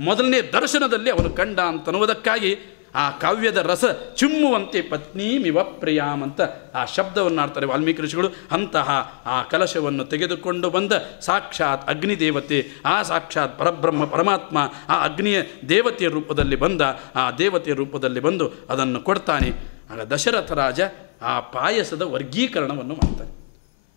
ಮೊದಲನೇ ದರ್ಶನದಲ್ಲಿ ಅವನು ಕಂಡ ಅಂತನ್ನುವುದಕ್ಕಾಗಿ ಆ ಕಾವ್ಯದ ರಸ ಚಿಮ್ಮುವಂತೆ ಪತ್ನೀಮಿವ ಪ್ರಿಯಾಮ್ ಅಂತ ಆ ಶಬ್ದವನ್ನು ಆಡ್ತಾರೆ ವಾಲ್ಮೀಕಿ ಋಷಿಗಳು. ಅಂತಹ ಆ ಕಲಶವನ್ನು ತೆಗೆದುಕೊಂಡು ಬಂದ ಸಾಕ್ಷಾತ್ ಅಗ್ನಿ ದೇವತೆ, ಆ ಸಾಕ್ಷಾತ್ ಪರಬ್ರಹ್ಮ ಪರಮಾತ್ಮ, ಆ ಅಗ್ನಿಯ ದೇವತೆಯ ರೂಪದಲ್ಲಿ ಬಂದ, ಆ ದೇವತೆಯ ರೂಪದಲ್ಲಿ ಬಂದು ಅದನ್ನು ಕೊಡ್ತಾನೆ. ಆಗ ದಶರಥ ರಾಜ ಆ ಪಾಯಸದ ವರ್ಗೀಕರಣವನ್ನು ಮಾಡ್ತಾನೆ.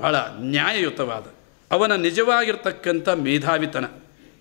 ಬಹಳ ನ್ಯಾಯಯುತವಾದ, ಅವನ ನಿಜವಾಗಿರ್ತಕ್ಕಂಥ ಮೇಧಾವಿತನ.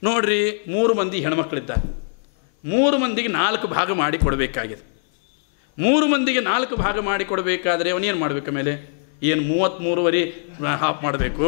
ನೋಡ್ರಿ, ಮೂರು ಮಂದಿ ಹೆಣ್ಮಕ್ಳಿದ್ದಾರೆ. ಮೂರು ಮಂದಿಗೆ ನಾಲ್ಕು ಭಾಗ ಮಾಡಿ ಕೊಡಬೇಕಾಗಿದೆ. ಮೂರು ಮಂದಿಗೆ ನಾಲ್ಕು ಭಾಗ ಮಾಡಿ ಕೊಡಬೇಕಾದ್ರೆ ಅವನೇನು ಮಾಡಬೇಕು ಮೇಲೆ ಏನು ಮೂವತ್ತ್ಮೂರುವರೆ ಹಾಫ್ ಮಾಡಬೇಕು?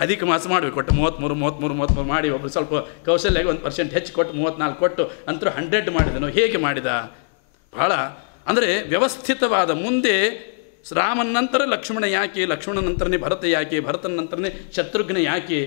ಅಧಿಕ ಮಾಸ ಮಾಡಬೇಕು ಒಟ್ಟು ಮೂವತ್ತ್ಮೂರು ಮೂವತ್ತ್ಮೂರು ಮೂವತ್ತ್ಮೂರು ಮಾಡಿ ಒಬ್ಬರು ಸ್ವಲ್ಪ ಕೌಶಲ್ಯಾಗಿ ಒಂದು ಪರ್ಸೆಂಟ್ ಹೆಚ್ಚು ಕೊಟ್ಟು ಮೂವತ್ತ್ನಾಲ್ಕು ಕೊಟ್ಟು ಅಂತರೂ ಹಂಡ್ರೆಡ್ ಮಾಡಿದನು ಹೇಗೆ ಮಾಡಿದ? ಭಾಳ ಅಂದರೆ ವ್ಯವಸ್ಥಿತವಾದ ಮುಂದೆ ರಾಮನ ನಂತರ ಲಕ್ಷ್ಮಣ ಯಾಕೆ ಲಕ್ಷ್ಮಣ ನಂತರನೇ ಭರತ ಯಾಕೆ, ಭರತನ ನಂತರನೇ ಶತ್ರುಘ್ನ ಯಾಕೆ?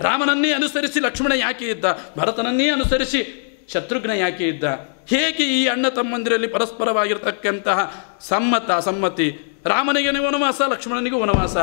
ರಾಮನನ್ನೇ ಅನುಸರಿಸಿ ಲಕ್ಷ್ಮಣ ಯಾಕೆ ಇದ್ದ? ಭರತನನ್ನೇ ಅನುಸರಿಸಿ ಶತ್ರುಘ್ನ ಯಾಕೆ ಇದ್ದ? ಹೇಗೆ ಈ ಅಣ್ಣ ತಮ್ಮಂದಿರಲ್ಲಿ ಪರಸ್ಪರವಾಗಿರ್ತಕ್ಕಂತಹ ಸಮ್ಮತ ಸಮ್ಮತಿ ರಾಮನಿಗೆ ವನವಾಸ, ಲಕ್ಷ್ಮಣನಿಗೂ ವನವಾಸ.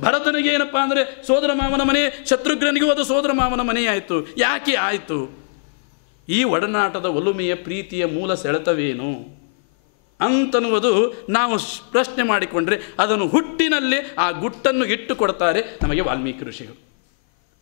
ಭರತನಿಗೆ ಏನಪ್ಪ ಅಂದರೆ ಸೋದರ ಮಾವನ ಮನೆ ಶತ್ರುಘ್ನಿಗೂ ಅದು ಸೋದರ ಮಾವನ ಮನೆಯಾಯಿತು ಯಾಕೆ ಆಯಿತು? ಈ ಒಡನಾಟದ ಒಲುಮೆಯ ಪ್ರೀತಿಯ ಮೂಲ ಸೆಳೆತವೇನು? ಅಂತನ್ನುವುದು ನಾವು ಪ್ರಶ್ನೆ ಮಾಡಿಕೊಂಡ್ರೆ ಅದನ್ನು ಹುಟ್ಟಿನಲ್ಲೇ ಆ ಗುಟ್ಟನ್ನು ಇಟ್ಟು ಕೊಡ್ತಾರೆ ನಮಗೆ ವಾಲ್ಮೀಕಿ ಋಷಿಗಳು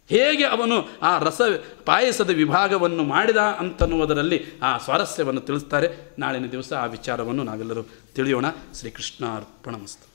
ಹೇಗೆ ಅವನು ಆ ರಸ ಪಾಯಸದ ವಿಭಾಗವನ್ನು ಮಾಡಿದ ಅಂತನ್ನುವುದರಲ್ಲಿ ಆ ಸ್ವಾರಸ್ಯವನ್ನು ತಿಳಿಸ್ತಾರೆ. ನಾಳಿನ ದಿವಸ ಆ ವಿಚಾರವನ್ನು ನಾವೆಲ್ಲರೂ ತಿಳಿಯೋಣ. ಶ್ರೀಕೃಷ್ಣ ಅರ್ಪಣಮಸ್ತು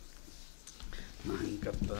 ಮಸ್ತ ಹರಿಕರ್ತ